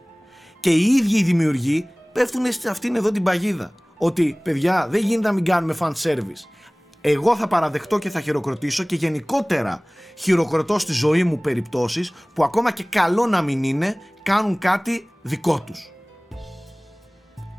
Και οι ίδιοι οι δημιουργοί πέφτουν σε αυτήν εδώ την παγίδα. Ότι παιδιά δεν γίνεται να μην κάνουμε fan service εγώ θα παραδεχτώ και θα χειροκροτήσω και γενικότερα χειροκροτώ στη ζωή μου περιπτώσεις που ακόμα και καλό να μην είναι κάνουν κάτι δικό τους.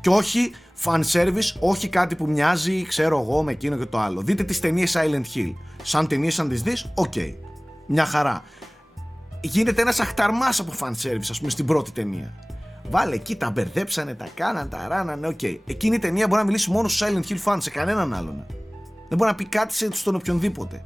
Και όχι fan service, όχι κάτι που μοιάζει, ξέρω εγώ, με εκείνο και το άλλο. Δείτε τις ταινίες Silent Hill. Σαν ταινίες αν τις δεις, οκ. Μια χαρά. Γίνεται ένας αχταρμάς από fan service, ας πούμε, στην πρώτη ταινία. Βάλε εκεί, τα μπερδέψανε, τα κάναν, τα ράνανε, οκ. Εκείνη η ταινία μπορεί να μιλήσει μόνο στους Silent Hill fans, σε κανέναν άλλον. Δεν μπορεί να πει κάτι στον οποιονδήποτε.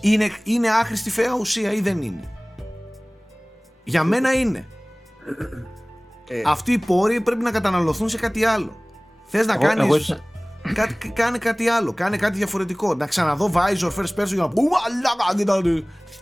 Είναι, είναι άχρηστη φαία ουσία ή δεν είναι; Για μένα είναι. Ε. Αυτοί οι πόροι πρέπει να καταναλωθούν σε κάτι άλλο. Θες να κάνεις... Κάτι, κάνε κάτι άλλο, κάνε κάτι διαφορετικό. Να ξαναδώ Visor First Person για να πω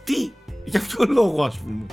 Τι, για ποιο λόγο ας πούμε.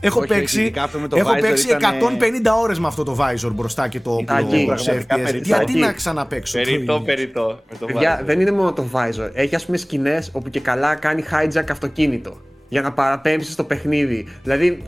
Έχω Όχι, παίξει, το έχω Visor παίξει ήταν, 150 ώρες με αυτό το Visor μπροστά και το Ήταν Pro εκεί, πραγματικά FPS. περιττό. Γιατί Εκεί. να ξαναπαίξω. το Περιττό, ίδιο; περιττό. Με το Παιδιά, Visor. δεν είναι μόνο το visor. Έχει ας πούμε σκηνές όπου και καλά κάνει hijack αυτοκίνητο για να παραπέμψεις στο παιχνίδι. Δηλαδή,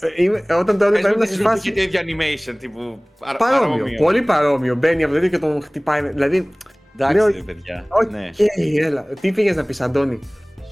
ε, είμαι- όταν το έβλεπα Πες μου, ήμουν δεν στη σου φάση. είχε τέτοιο animation τύπου αρα- Παρόμοιο, παρόμοιο. πολύ παρόμοιο. Μπαίνει από το ίδιο και τον χτυπάει. Δηλαδή, Εντάξει, λέω, ρε παιδιά. όχι, Ναι. έλα. Τι πήγες να πεις, Αντώνη;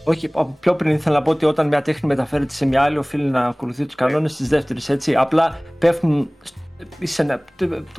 Όχι, από πιο πριν ήθελα να πω ότι όταν μια τέχνη μεταφέρεται σε μια άλλη, οφείλει να ακολουθεί τους κανόνες της δεύτερης. Έτσι. Απλά πέφτουν σε ένα,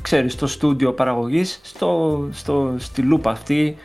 ξέρεις, στο στούντιο παραγωγής, στο, στο, στη λούπα αυτή,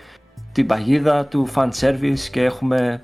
την παγίδα του fan service και έχουμε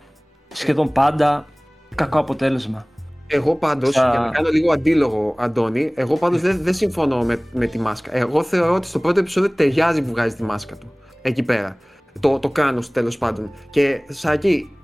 σχεδόν πάντα κακό αποτέλεσμα. Εγώ πάντως, Σα- για να κάνω λίγο αντίλογο, Αντώνη, εγώ πάντως δεν, δεν συμφωνώ με, με τη μάσκα. Εγώ θεωρώ ότι στο πρώτο επεισόδιο ταιριάζει που βγάζει τη μάσκα του. Εκεί πέρα. Το, το κάνω τέλος πάντων. Και Σάκη,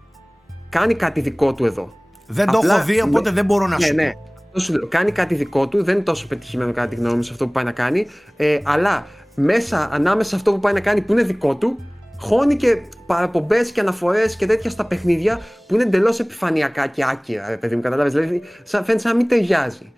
κάνει κάτι δικό του εδώ. Δεν το Απλά- έχω δει, οπότε δεν μπορώ να ναι, σου ναι. πω. Αυτό σου λέω. Κάνει κάτι δικό του, δεν είναι τόσο πετυχημένο κατά τη γνώμη μου σε αυτό που πάει να κάνει. Ε, αλλά μέσα, ανάμεσα σε αυτό που πάει να κάνει που είναι δικό του, χώνει και παραπομπές και αναφορές και τέτοια στα παιχνίδια που είναι εντελώς επιφανειακά και άκυρα, ρε παιδί μου, καταλάβεις. Δηλαδή, σαν, φαίνεται σαν να μην ταιριάζει.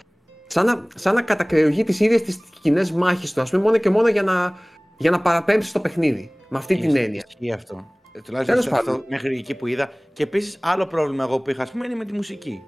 Σαν να, σαν να κατακρεουργεί τις ίδιες τις κοινές μάχες του, ας πούμε, μόνο και μόνο για να, για να παραπέμψει στο παιχνίδι. Με αυτή την έννοια. Ισχύει αυτό. Ε, Τουλάχιστον Τέλος σε αυτό, πάντων. μέχρι εκεί που είδα. Και επίσης άλλο πρόβλημα εγώ που είχα, ας πούμε, είναι με τη μουσική.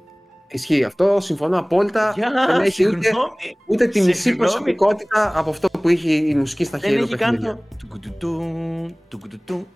Ισχύει αυτό, συμφωνώ απόλυτα. Για, δεν έχει ούτε, συγγνώμη. ούτε τη μισή Συγγνώμη. προσωπικότητα από αυτό που είχε η μουσική στα Δεν χέρια έχει καν το. τουκουτουτούν, τουκουτουτούν,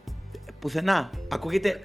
Πουθενά. Ακούγεται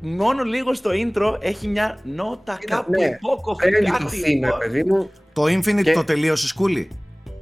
μόνο λίγο στο intro έχει μια νότα Κοίτα, κάπου ναι, υπόκοφη. Παίρνει το κάτι theme, ρε υπό- παιδί μου. Το Infinite Και- το τελείωσε σκούλι.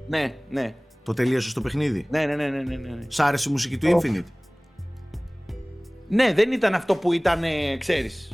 Ναι, ναι. Το τελείωσε στο παιχνίδι; Ναι, ναι, ναι, ναι, ναι, ναι. Σ' άρεσε η μουσική του Infinite; Ναι, δεν ήταν αυτό που ήταν, ε, ξέρεις.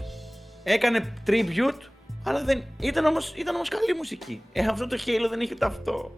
Έκανε tribute, αλλά δεν... Ήταν όμως, ήταν όμως καλή μουσική. Ε, αυτό το Halo δεν έχει ούτε αυτό.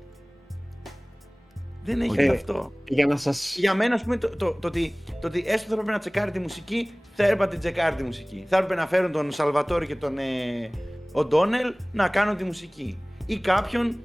Δεν έχει Ε, ούτε αυτό. Για να σας... Για μένα, ας πούμε, το, το, το, ότι, το ότι έστω θα έπρεπε να τσεκάρει τη μουσική, θα έπρεπε να την τσεκάρει τη μουσική. Θα έπρεπε να φέρουν τον Σαλβατόρι και τον ε, Ο'Ντόνελ να κάνουν τη μουσική. Ή κάποιον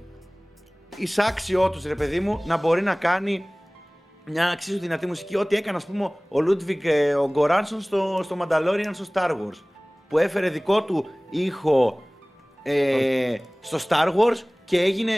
ισάξιό τους, ρε παιδί μου, να μπορεί να κάνει μια εξίσου δυνατή μουσική. Ό,τι έκανε, ας πούμε, ο Λούντβιχ ε, ο Γκόρανσον στο, στο Mandalorian στο Star Wars. Που έφερε δικό του ήχο ε, στο Star Wars και έγινε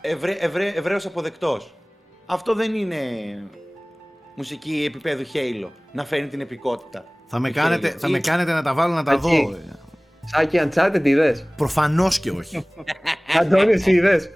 ευρέ, ευρέ, ευρέως αποδεκτός. Αυτό δεν είναι μουσική επίπεδου Halo, να φέρνει την επικότητα. Θα με, του κάνετε, Halo. θα Ή- με κάνετε να τα βάλω να τα Εκεί. δω. Σάκη, Uncharted είδες; Προφανώς και όχι. Αντώνη, εσύ είδες;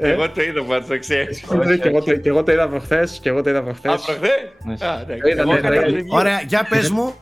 Ε, Εγώ το είδα πάντως, το ξέρεις. είδες, και εγώ το- και εγώ το είδα προχθές, και εγώ το είδα Α, προχθές; προχθές. Ναι. Α, εντάξει. Το είδα, Εγώ ναι, έκανα το είδα. review. Ωραία, για πες μου.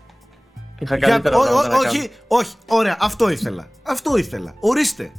Είχα Για, καλύτερα ό- πράγματα ό- να κάνω. όχι, όχι, ωραία, αυτό ήθελα. Αυτό ήθελα. Ορίστε.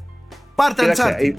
Πάρτε Κοίταξε, Uncharted. ε,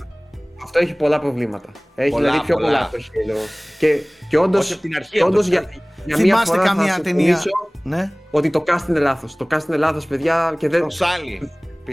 αυτό έχει πολλά προβλήματα. Έχει Πολλά, δηλαδή πιο πολλά, πολλά. από το Halo. Και, και όντως, Όχι από την αρχή, και από το όντως για, αρχή. για μία Θυμάστε φορά θα καμία ταινία. συμφωνήσω Ναι. ότι το cast είναι λάθος. Το cast είναι λάθος, παιδιά, και δεν, Το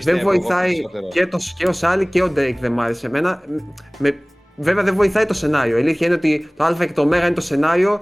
Σάλι. δεν πιστεύω εγώ βοηθάει περισσότερο. και, το, και ο Σάλι και ο Drake δεν μ' άρεσε εμένα. Με, βέβαια δεν βοηθάει το σενάριο. Η αλήθεια είναι ότι το Α και το Ω είναι το σενάριο.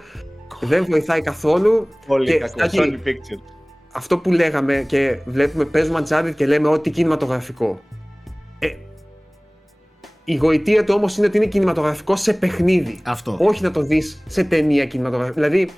Δεν βοηθάει καθόλου. Πολύ και, κακό. Σάκη, Sony Pictures. αυτό που λέγαμε και βλέπουμε, παίζουμε Uncharted και λέμε ότι κινηματογραφικό. Ε, η γοητεία του όμως είναι ότι είναι κινηματογραφικό σε παιχνίδι. Αυτό. Όχι να το δεις σε ταινία κινηματογραφική. Δηλαδή,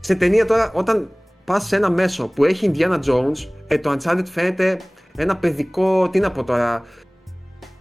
σε ταινία τώρα, όταν πας σε ένα μέσο που έχει Indiana Jones, ε, το Uncharted φαίνεται ένα παιδικό, τι να πω τώρα,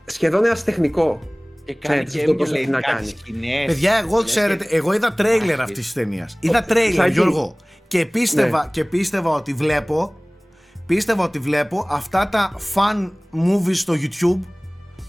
σχεδόν ένας τεχνικό. Και κάνει Ξέρεις, και αυτό πώς emulate έχει να κάτι κάνει. σκηνές. Παιδιά, εγώ Λες ξέρετε, και- εγώ είδα τρέιλερ Άχι. αυτής της ταινίας. Είδα τρέιλερ, Σαγί. Γιώργο. Και πίστευα, Ναι. και πίστευα ότι βλέπω. Πίστευα ότι βλέπω αυτά τα fan movies στο YouTube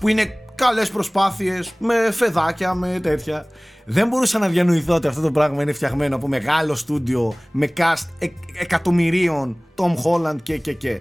που είναι καλές προσπάθειες με φεδάκια, με τέτοια. Δεν μπορούσα να διανοηθώ ότι αυτό το πράγμα είναι φτιαγμένο από μεγάλο στούντιο με cast εκ- εκατομμυρίων Tom Holland και και και.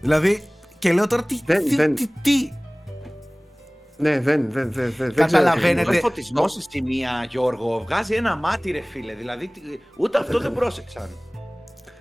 Δηλαδή, και λέω τώρα τι, Δεν- τι, δεν- τι, τι, Ναι, δεν, δεν, δεν, δεν, δεν ξέρω τι Καταλαβαίνετε. είναι. Ο φωτισμό στη σημεία, Γιώργο, βγάζει ένα μάτι, ρε φίλε. Δηλαδή, τι- ούτε αυτό δεν πρόσεξαν.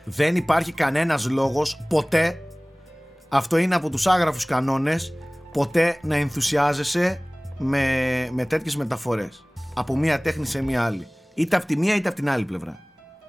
Δεν υπάρχει κανένας λόγος ποτέ, αυτό είναι από τους άγραφους κανόνες, ποτέ να ενθουσιάζεσαι με, με τέτοιες μεταφορές. Από μία τέχνη σε μία άλλη. Είτε από τη μία είτε από την άλλη πλευρά.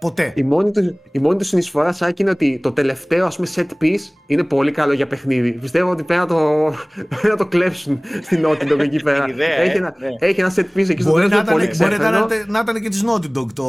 Ποτέ. Η μόνη, του, η μόνη του συνεισφορά Σάκη είναι ότι το τελευταίο ας πούμε set piece είναι πολύ καλό για παιχνίδι. Πιστεύω ότι πρέπει να το, πρέπει να το κλέψουν στην Naughty Dog εκεί πέρα. ιδέα, ε, έχει, ένα, ναι. έχει ένα set piece εκεί στο Μπορεί τέλος να, είναι πολύ ήταν, μπορεί να, ξέφρενο. ήταν- να ήταν και της Naughty Dog το,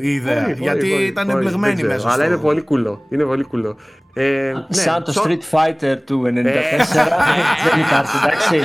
η ιδέα. Μπορεί, μπορεί, γιατί μπορεί, ήταν μπορεί, εμπλεγμένη δεν ξέρω, μέσα. Αλλά στο- είναι πολύ κουλό. Είναι πολύ κουλό. Ε, ναι, Σαν το σο- Street Fighter του 94 δεν υπάρχει, εντάξει.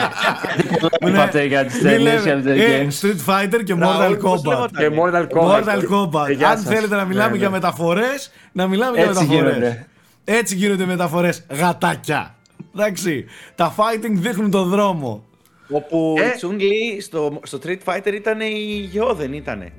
Γιατί πολλά Ναι, είπατε για τις μην ταινίες λέμε, για τις ε, games. Street Fighter και Ραούλ, Mortal πώς Kombat. λεγόταν; Και Mortal Kombat. Mortal Kombat. Ε, γεια Αν σας. θέλετε να μιλάμε Ναι, για ναι. μεταφορές, να μιλάμε για Έτσι μεταφορές. γίνονται. Έτσι γίνονται οι μεταφορές. Γατάκια. Εντάξει. Τα fighting δείχνουν τον δρόμο. Όπου Ε. η Τσούγκλι στο, στο Street Fighter ήταν η γιο, δεν ήτανε.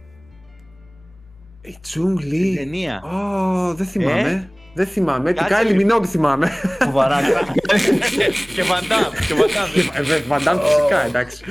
Η Τσουνγκ Στην Λι. ταινία. Ω, δεν θυμάμαι. Δεν θυμάμαι. Την Κάτσε Kylie λίγο. Minogue θυμάμαι. Φοβαρά. και Βαντάμ, και Βαντάμ. Ε, Βαντάμ φυσικά, εντάξει.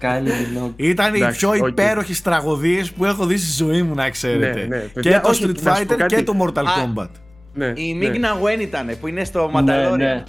Kylie Minogue. Ήταν οι Εντάξει, πιο οκ. υπέροχες τραγωδίες που έχω δει στη ζωή μου, να ξέρετε. Ναι, ναι. Και Παιδιά, το όχι, Street να σου πω Fighter κάτι. και το Mortal Α, Kombat. Ναι, Η ναι, Μίγνα Γουέν ήταν που είναι στο Ναι, Μανταλόρι. ναι.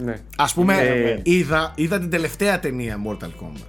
ναι. Ας πούμε, Ε. είδα, είδα την τελευταία ταινία Mortal Kombat.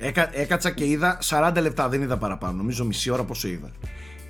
Έκα, έκατσα και είδα 40 λεπτά, δεν είδα παραπάνω. Νομίζω μισή ώρα πόσο είδα.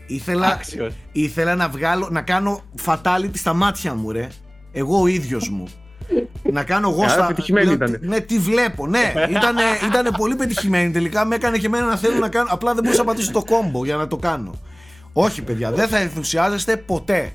Ήθελα, Άξιος. ήθελα να βγάλω, να κάνω fatality στα μάτια μου, ρε. Εγώ ο ίδιος μου. να κάνω εγώ Άρα στα. πετυχημένη λέω, ήτανε. Ναι, τι βλέπω. Ναι, ήτανε, ήτανε πολύ πετυχημένη. Τελικά με έκανε και εμένα να θέλω να κάνω. Απλά δεν μπορούσα να πατήσω το κόμπο για να το κάνω. Όχι, παιδιά, δεν θα ενθουσιάζεστε ποτέ.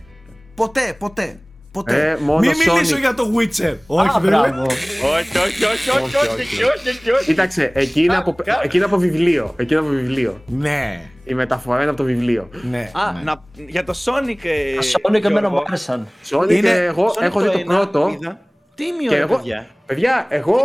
Ποτέ, ποτέ. Ποτέ. Ε, μόνο Μην μιλήσω Sonic. για το Witcher. Όχι, Α, δεν μπράβο. λέω. Όχι, όχι, όχι, όχι, όχι, όχι, όχι, όχι. Κοίταξε, εκεί είναι, από, κα- εκεί είναι από βιβλίο. Εκεί είναι από βιβλίο. Ναι, Η μεταφορά είναι από το βιβλίο. ναι. Α, ναι. να, για το Sonic. ε, Τα Sonic εμένα μου Γιώργο. άρεσαν. Sonic, Είναι- ε, εγώ Sonic έχω δει το ένα πρώτο. είδα. Τίμιο, Και ρε εγώ, παιδιά; παιδιά, εγώ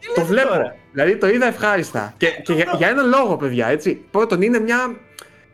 το λέτε βλέπω. τώρα; Δηλαδή το είδα ευχάριστα. Και, και για, για έναν λόγο, παιδιά, έτσι. Πρώτον, είναι μια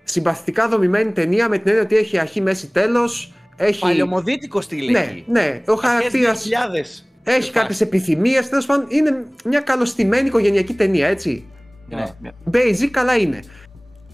συμπαθητικά δομημένη ταινία με την έννοια ότι έχει αρχή, μέση, τέλος. Έχει. Παλαιομοδίτικο στυλ Ναι, έχει. ναι. Ο χαρακτήρας Αρχές 2000. έχει κάποιες επιθυμίες. Τέλος πάντων, είναι μια καλωστημένη οικογενειακή ταινία, έτσι. Ναι, ναι. Basic καλά είναι.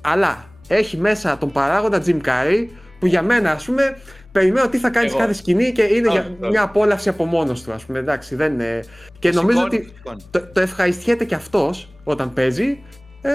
Αλλά έχει μέσα τον παράγοντα Jim Carrey που για μένα, ας πούμε, περιμένω τι θα κάνει σε Εγώ. κάθε σκηνή και είναι για Αυτό. μια απόλαυση από μόνος του, ας πούμε. Εντάξει, δεν είναι. Και Το νομίζω σηκώνει, ότι το σηκώνει. το, το ευχαριστιέται και αυτός όταν παίζει. Ε,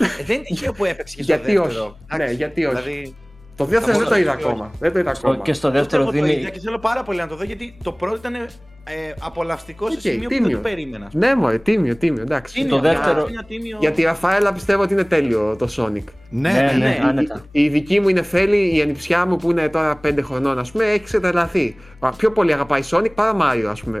Ε, δεν είναι τυχαίο που έπαιξε και στο Γιατί δεύτερο. όχι. Εντάξει, Ναι, γιατί όχι. Δηλαδή, το δεύτερο Θα δεν το μπορούσα, είδα γιατί όχι. ακόμα. Δεν το είδα Στο- ακόμα. Και στο Ούτε δεύτερο εγώ το είδα δίνει. και θέλω πάρα πολύ να το δω γιατί το πρώτο ήταν ε, απολαυστικός Οκ, σε σημείο που δεν τίμιο. το περίμενα. Ναι, μωρέ, τίμιο, τίμιο, εντάξει. Τίμιο, Το δεύτερο- ένα τίμιο- Για τη Ραφαέλα πιστεύω ότι είναι τέλειο το Sonic. Ναι, Ναι, ναι, ναι, ναι. άνετα. Η δική μου είναι Φέλη, η ανιψιά μου που είναι τώρα 5 χρονών, ας πούμε, έχει ξετρελαθεί. Α, Πιο πολύ αγαπάει Sonic παρά Mario, ας πούμε,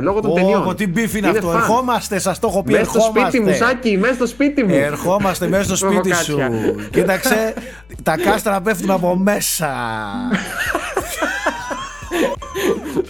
λόγω των ταινιών. Ω, τι beef είναι Είναι αυτό. φαν. Ερχόμαστε, σας το έχω πει. Μέσα στο σπίτι μου, ερχόμαστε. Σάκη, μέσα στο σπίτι μου. Ερχόμαστε μέσα στο σπίτι σου. Προβοκάτσια. Κοίταξε, τα κάστρα πέφτουν από μέσα.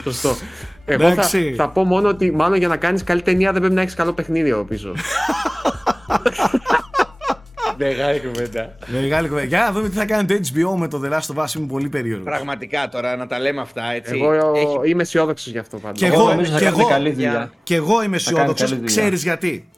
Σωστό. Εγώ θα, Εντάξει. θα πω μόνο ότι μάλλον για να κάνεις καλή ταινία δεν πρέπει να έχεις καλό παιχνίδι από πίσω. Μεγάλη κουβέντα. Μεγάλη κουβέντα. Για να δούμε τι θα κάνει το HBO με το The Last of Us. Είμαι πολύ περίεργος. Πραγματικά τώρα να τα λέμε αυτά έτσι. Εγώ Έχει- είμαι αισιόδοξος γι' αυτό πάντω. Και Εγώ εγώ, νομίζω θα και κάνει εγώ, καλή δουλειά. και εγώ είμαι κάνει αισιόδοξος. καλή δουλειά. Ξέρεις γιατί;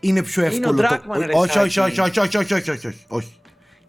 Είναι πιο ο εύκολο. το... Druckmann, ρε, όχι, όχι, Σάκη. όχι, όχι, όχι, όχι, όχι, όχι, όχι, όχι.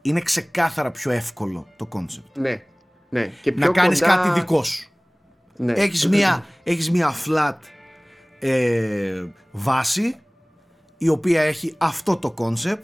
Είναι ξεκάθαρα πιο εύκολο το concept. Ναι. ναι. Και Να πιο κάνεις κοντά- κάτι δικό σου. Ναι. Έχεις μία, έχεις μία flat ε, βάση η οποία έχει αυτό το concept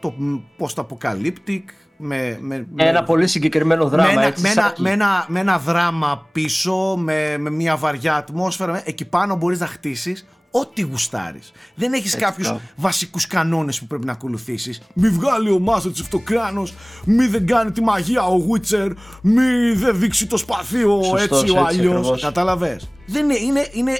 το post-apocalyptic με, με, Ένα πολύ συγκεκριμένο δράμα. με, ένα, έτσι, με, ένα, σάκι. με, ένα, με ένα δράμα πίσω, με, με μια βαριά ατμόσφαιρα. Εκεί πάνω μπορείς να χτίσεις ό,τι γουστάρεις. Δεν έχεις κάποιους μπράβο. βασικούς κανόνες που πρέπει να ακολουθήσεις. Μη βγάλει ο Μάστο αυτοκράνος, μη δεν κάνει τη μαγεία ο Witcher, μη δεν δείξει το σπαθί ο Σωστός, έτσι ο έτσι αλλιώς. ακριβώς. Κατάλαβες. Δεν είναι, είναι, είναι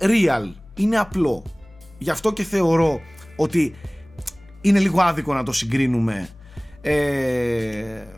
real, είναι απλό. Γι' αυτό και θεωρώ ότι είναι λίγο άδικο να το συγκρίνουμε ε,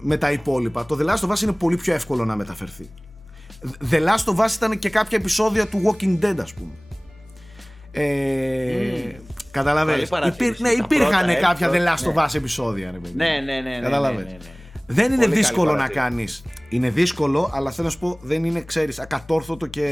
με τα υπόλοιπα. Το The Last of Us είναι πολύ πιο εύκολο να μεταφερθεί. The Last of Us ήταν και κάποια επεισόδια του Walking Dead ας πούμε. Ε, Καταλαβες. Καλή παρατήρηση. ναι, Τα υπήρχαν πρώτα κάποια The έξω, Last of ναι. Us επεισόδια. Ρε, παιδί. Ναι, ναι, ναι. ναι, ναι, Κατάλαβες. ναι, ναι. Δεν είναι Πολύ καλή δύσκολο να παρατήρηση. κάνεις. Είναι δύσκολο, αλλά θέλω να σου πω δεν είναι, ξέρεις, ακατόρθωτο και...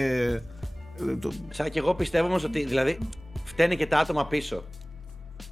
ε, το- Σαν και εγώ πιστεύω όμως ότι δηλαδή φταίνε και τα άτομα πίσω.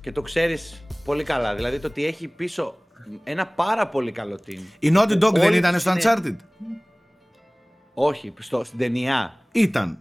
Και το ξέρεις πολύ καλά. Δηλαδή το ότι έχει πίσω ένα πάρα πολύ καλό team. Η Naughty Dog δεν Όλοι ήταν τους στο είναι- Uncharted; Όχι, στο, στην ταινία. Ήταν.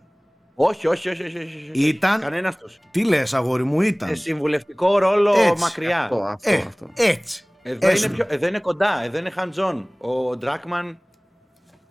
Όχι, όχι, όχι, όχι, όχι, όχι. Ήταν- Κανένας τους. Τι λες αγόρι μου, ήταν; Σε συμβουλευτικό ρόλο Έτσι. μακριά. Αυτό, αυτό, Ε, αυτό. έτσι. Εδώ είναι, Έσου. πιο, εδώ είναι κοντά, εδώ είναι hands-on. Ο Ντράκμαν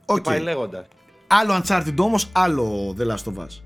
Οκ. και πάει λέγοντας. Άλλο Uncharted όμως, άλλο The Last of Us.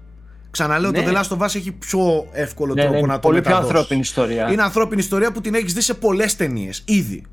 Ξαναλέω, Ναι. το The Last of Us έχει πιο εύκολο Ναι, τρόπο ναι, να το πολύ πιο μεταδώσεις. ανθρώπινη ιστορία. Είναι ανθρώπινη ιστορία που την έχεις δει σε πολλές ταινίες, ήδη.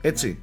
Έτσι.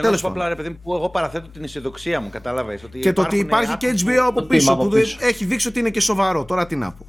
Θέλω Τέλος να σου πω πάντων. απλά ρε παιδί μου, που εγώ παραθέτω την αισιοδοξία μου, κατάλαβες. Ότι Και το ότι υπάρχουν υπάρχει και άτομα HBO από Το πίσω, team από που δεν- πίσω. έχει δείξει ότι είναι και σοβαρό. Τώρα τι να πω.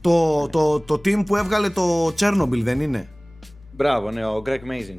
Το, το, το team που έβγαλε το Chernobyl δεν είναι; που- Μπράβο, ναι, ο Greg Mazin.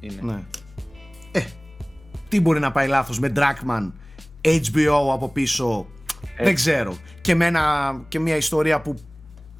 Είναι. Ναι. Ε, τι μπορεί να πάει λάθος με Dragman, HBO από πίσω, Ε. δεν ξέρω. Και, με ένα, και μια ιστορία που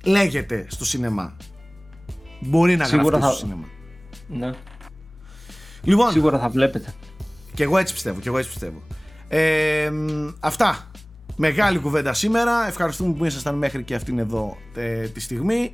λέγεται στο σινεμά. Μπορεί να Σίγουρα γραφτεί θα- στο σινεμά. Ναι, Λοιπόν, σίγουρα θα βλέπετε. και εγώ έτσι πιστεύω, και εγώ έτσι πιστεύω. Ε, μ, αυτά. Μεγάλη κουβέντα σήμερα. Ευχαριστούμε που ήσασταν μέχρι και αυτήν εδώ ε, τη στιγμή.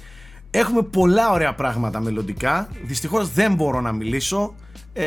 Έχουμε πολλά ωραία πράγματα μελλοντικά. Δυστυχώς δεν μπορώ να μιλήσω. Ε,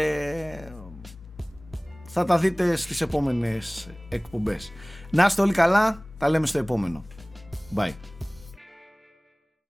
θα τα δείτε στις επόμενες εκπομπές. Να είστε όλοι καλά. Τα λέμε στο επόμενο. Bye.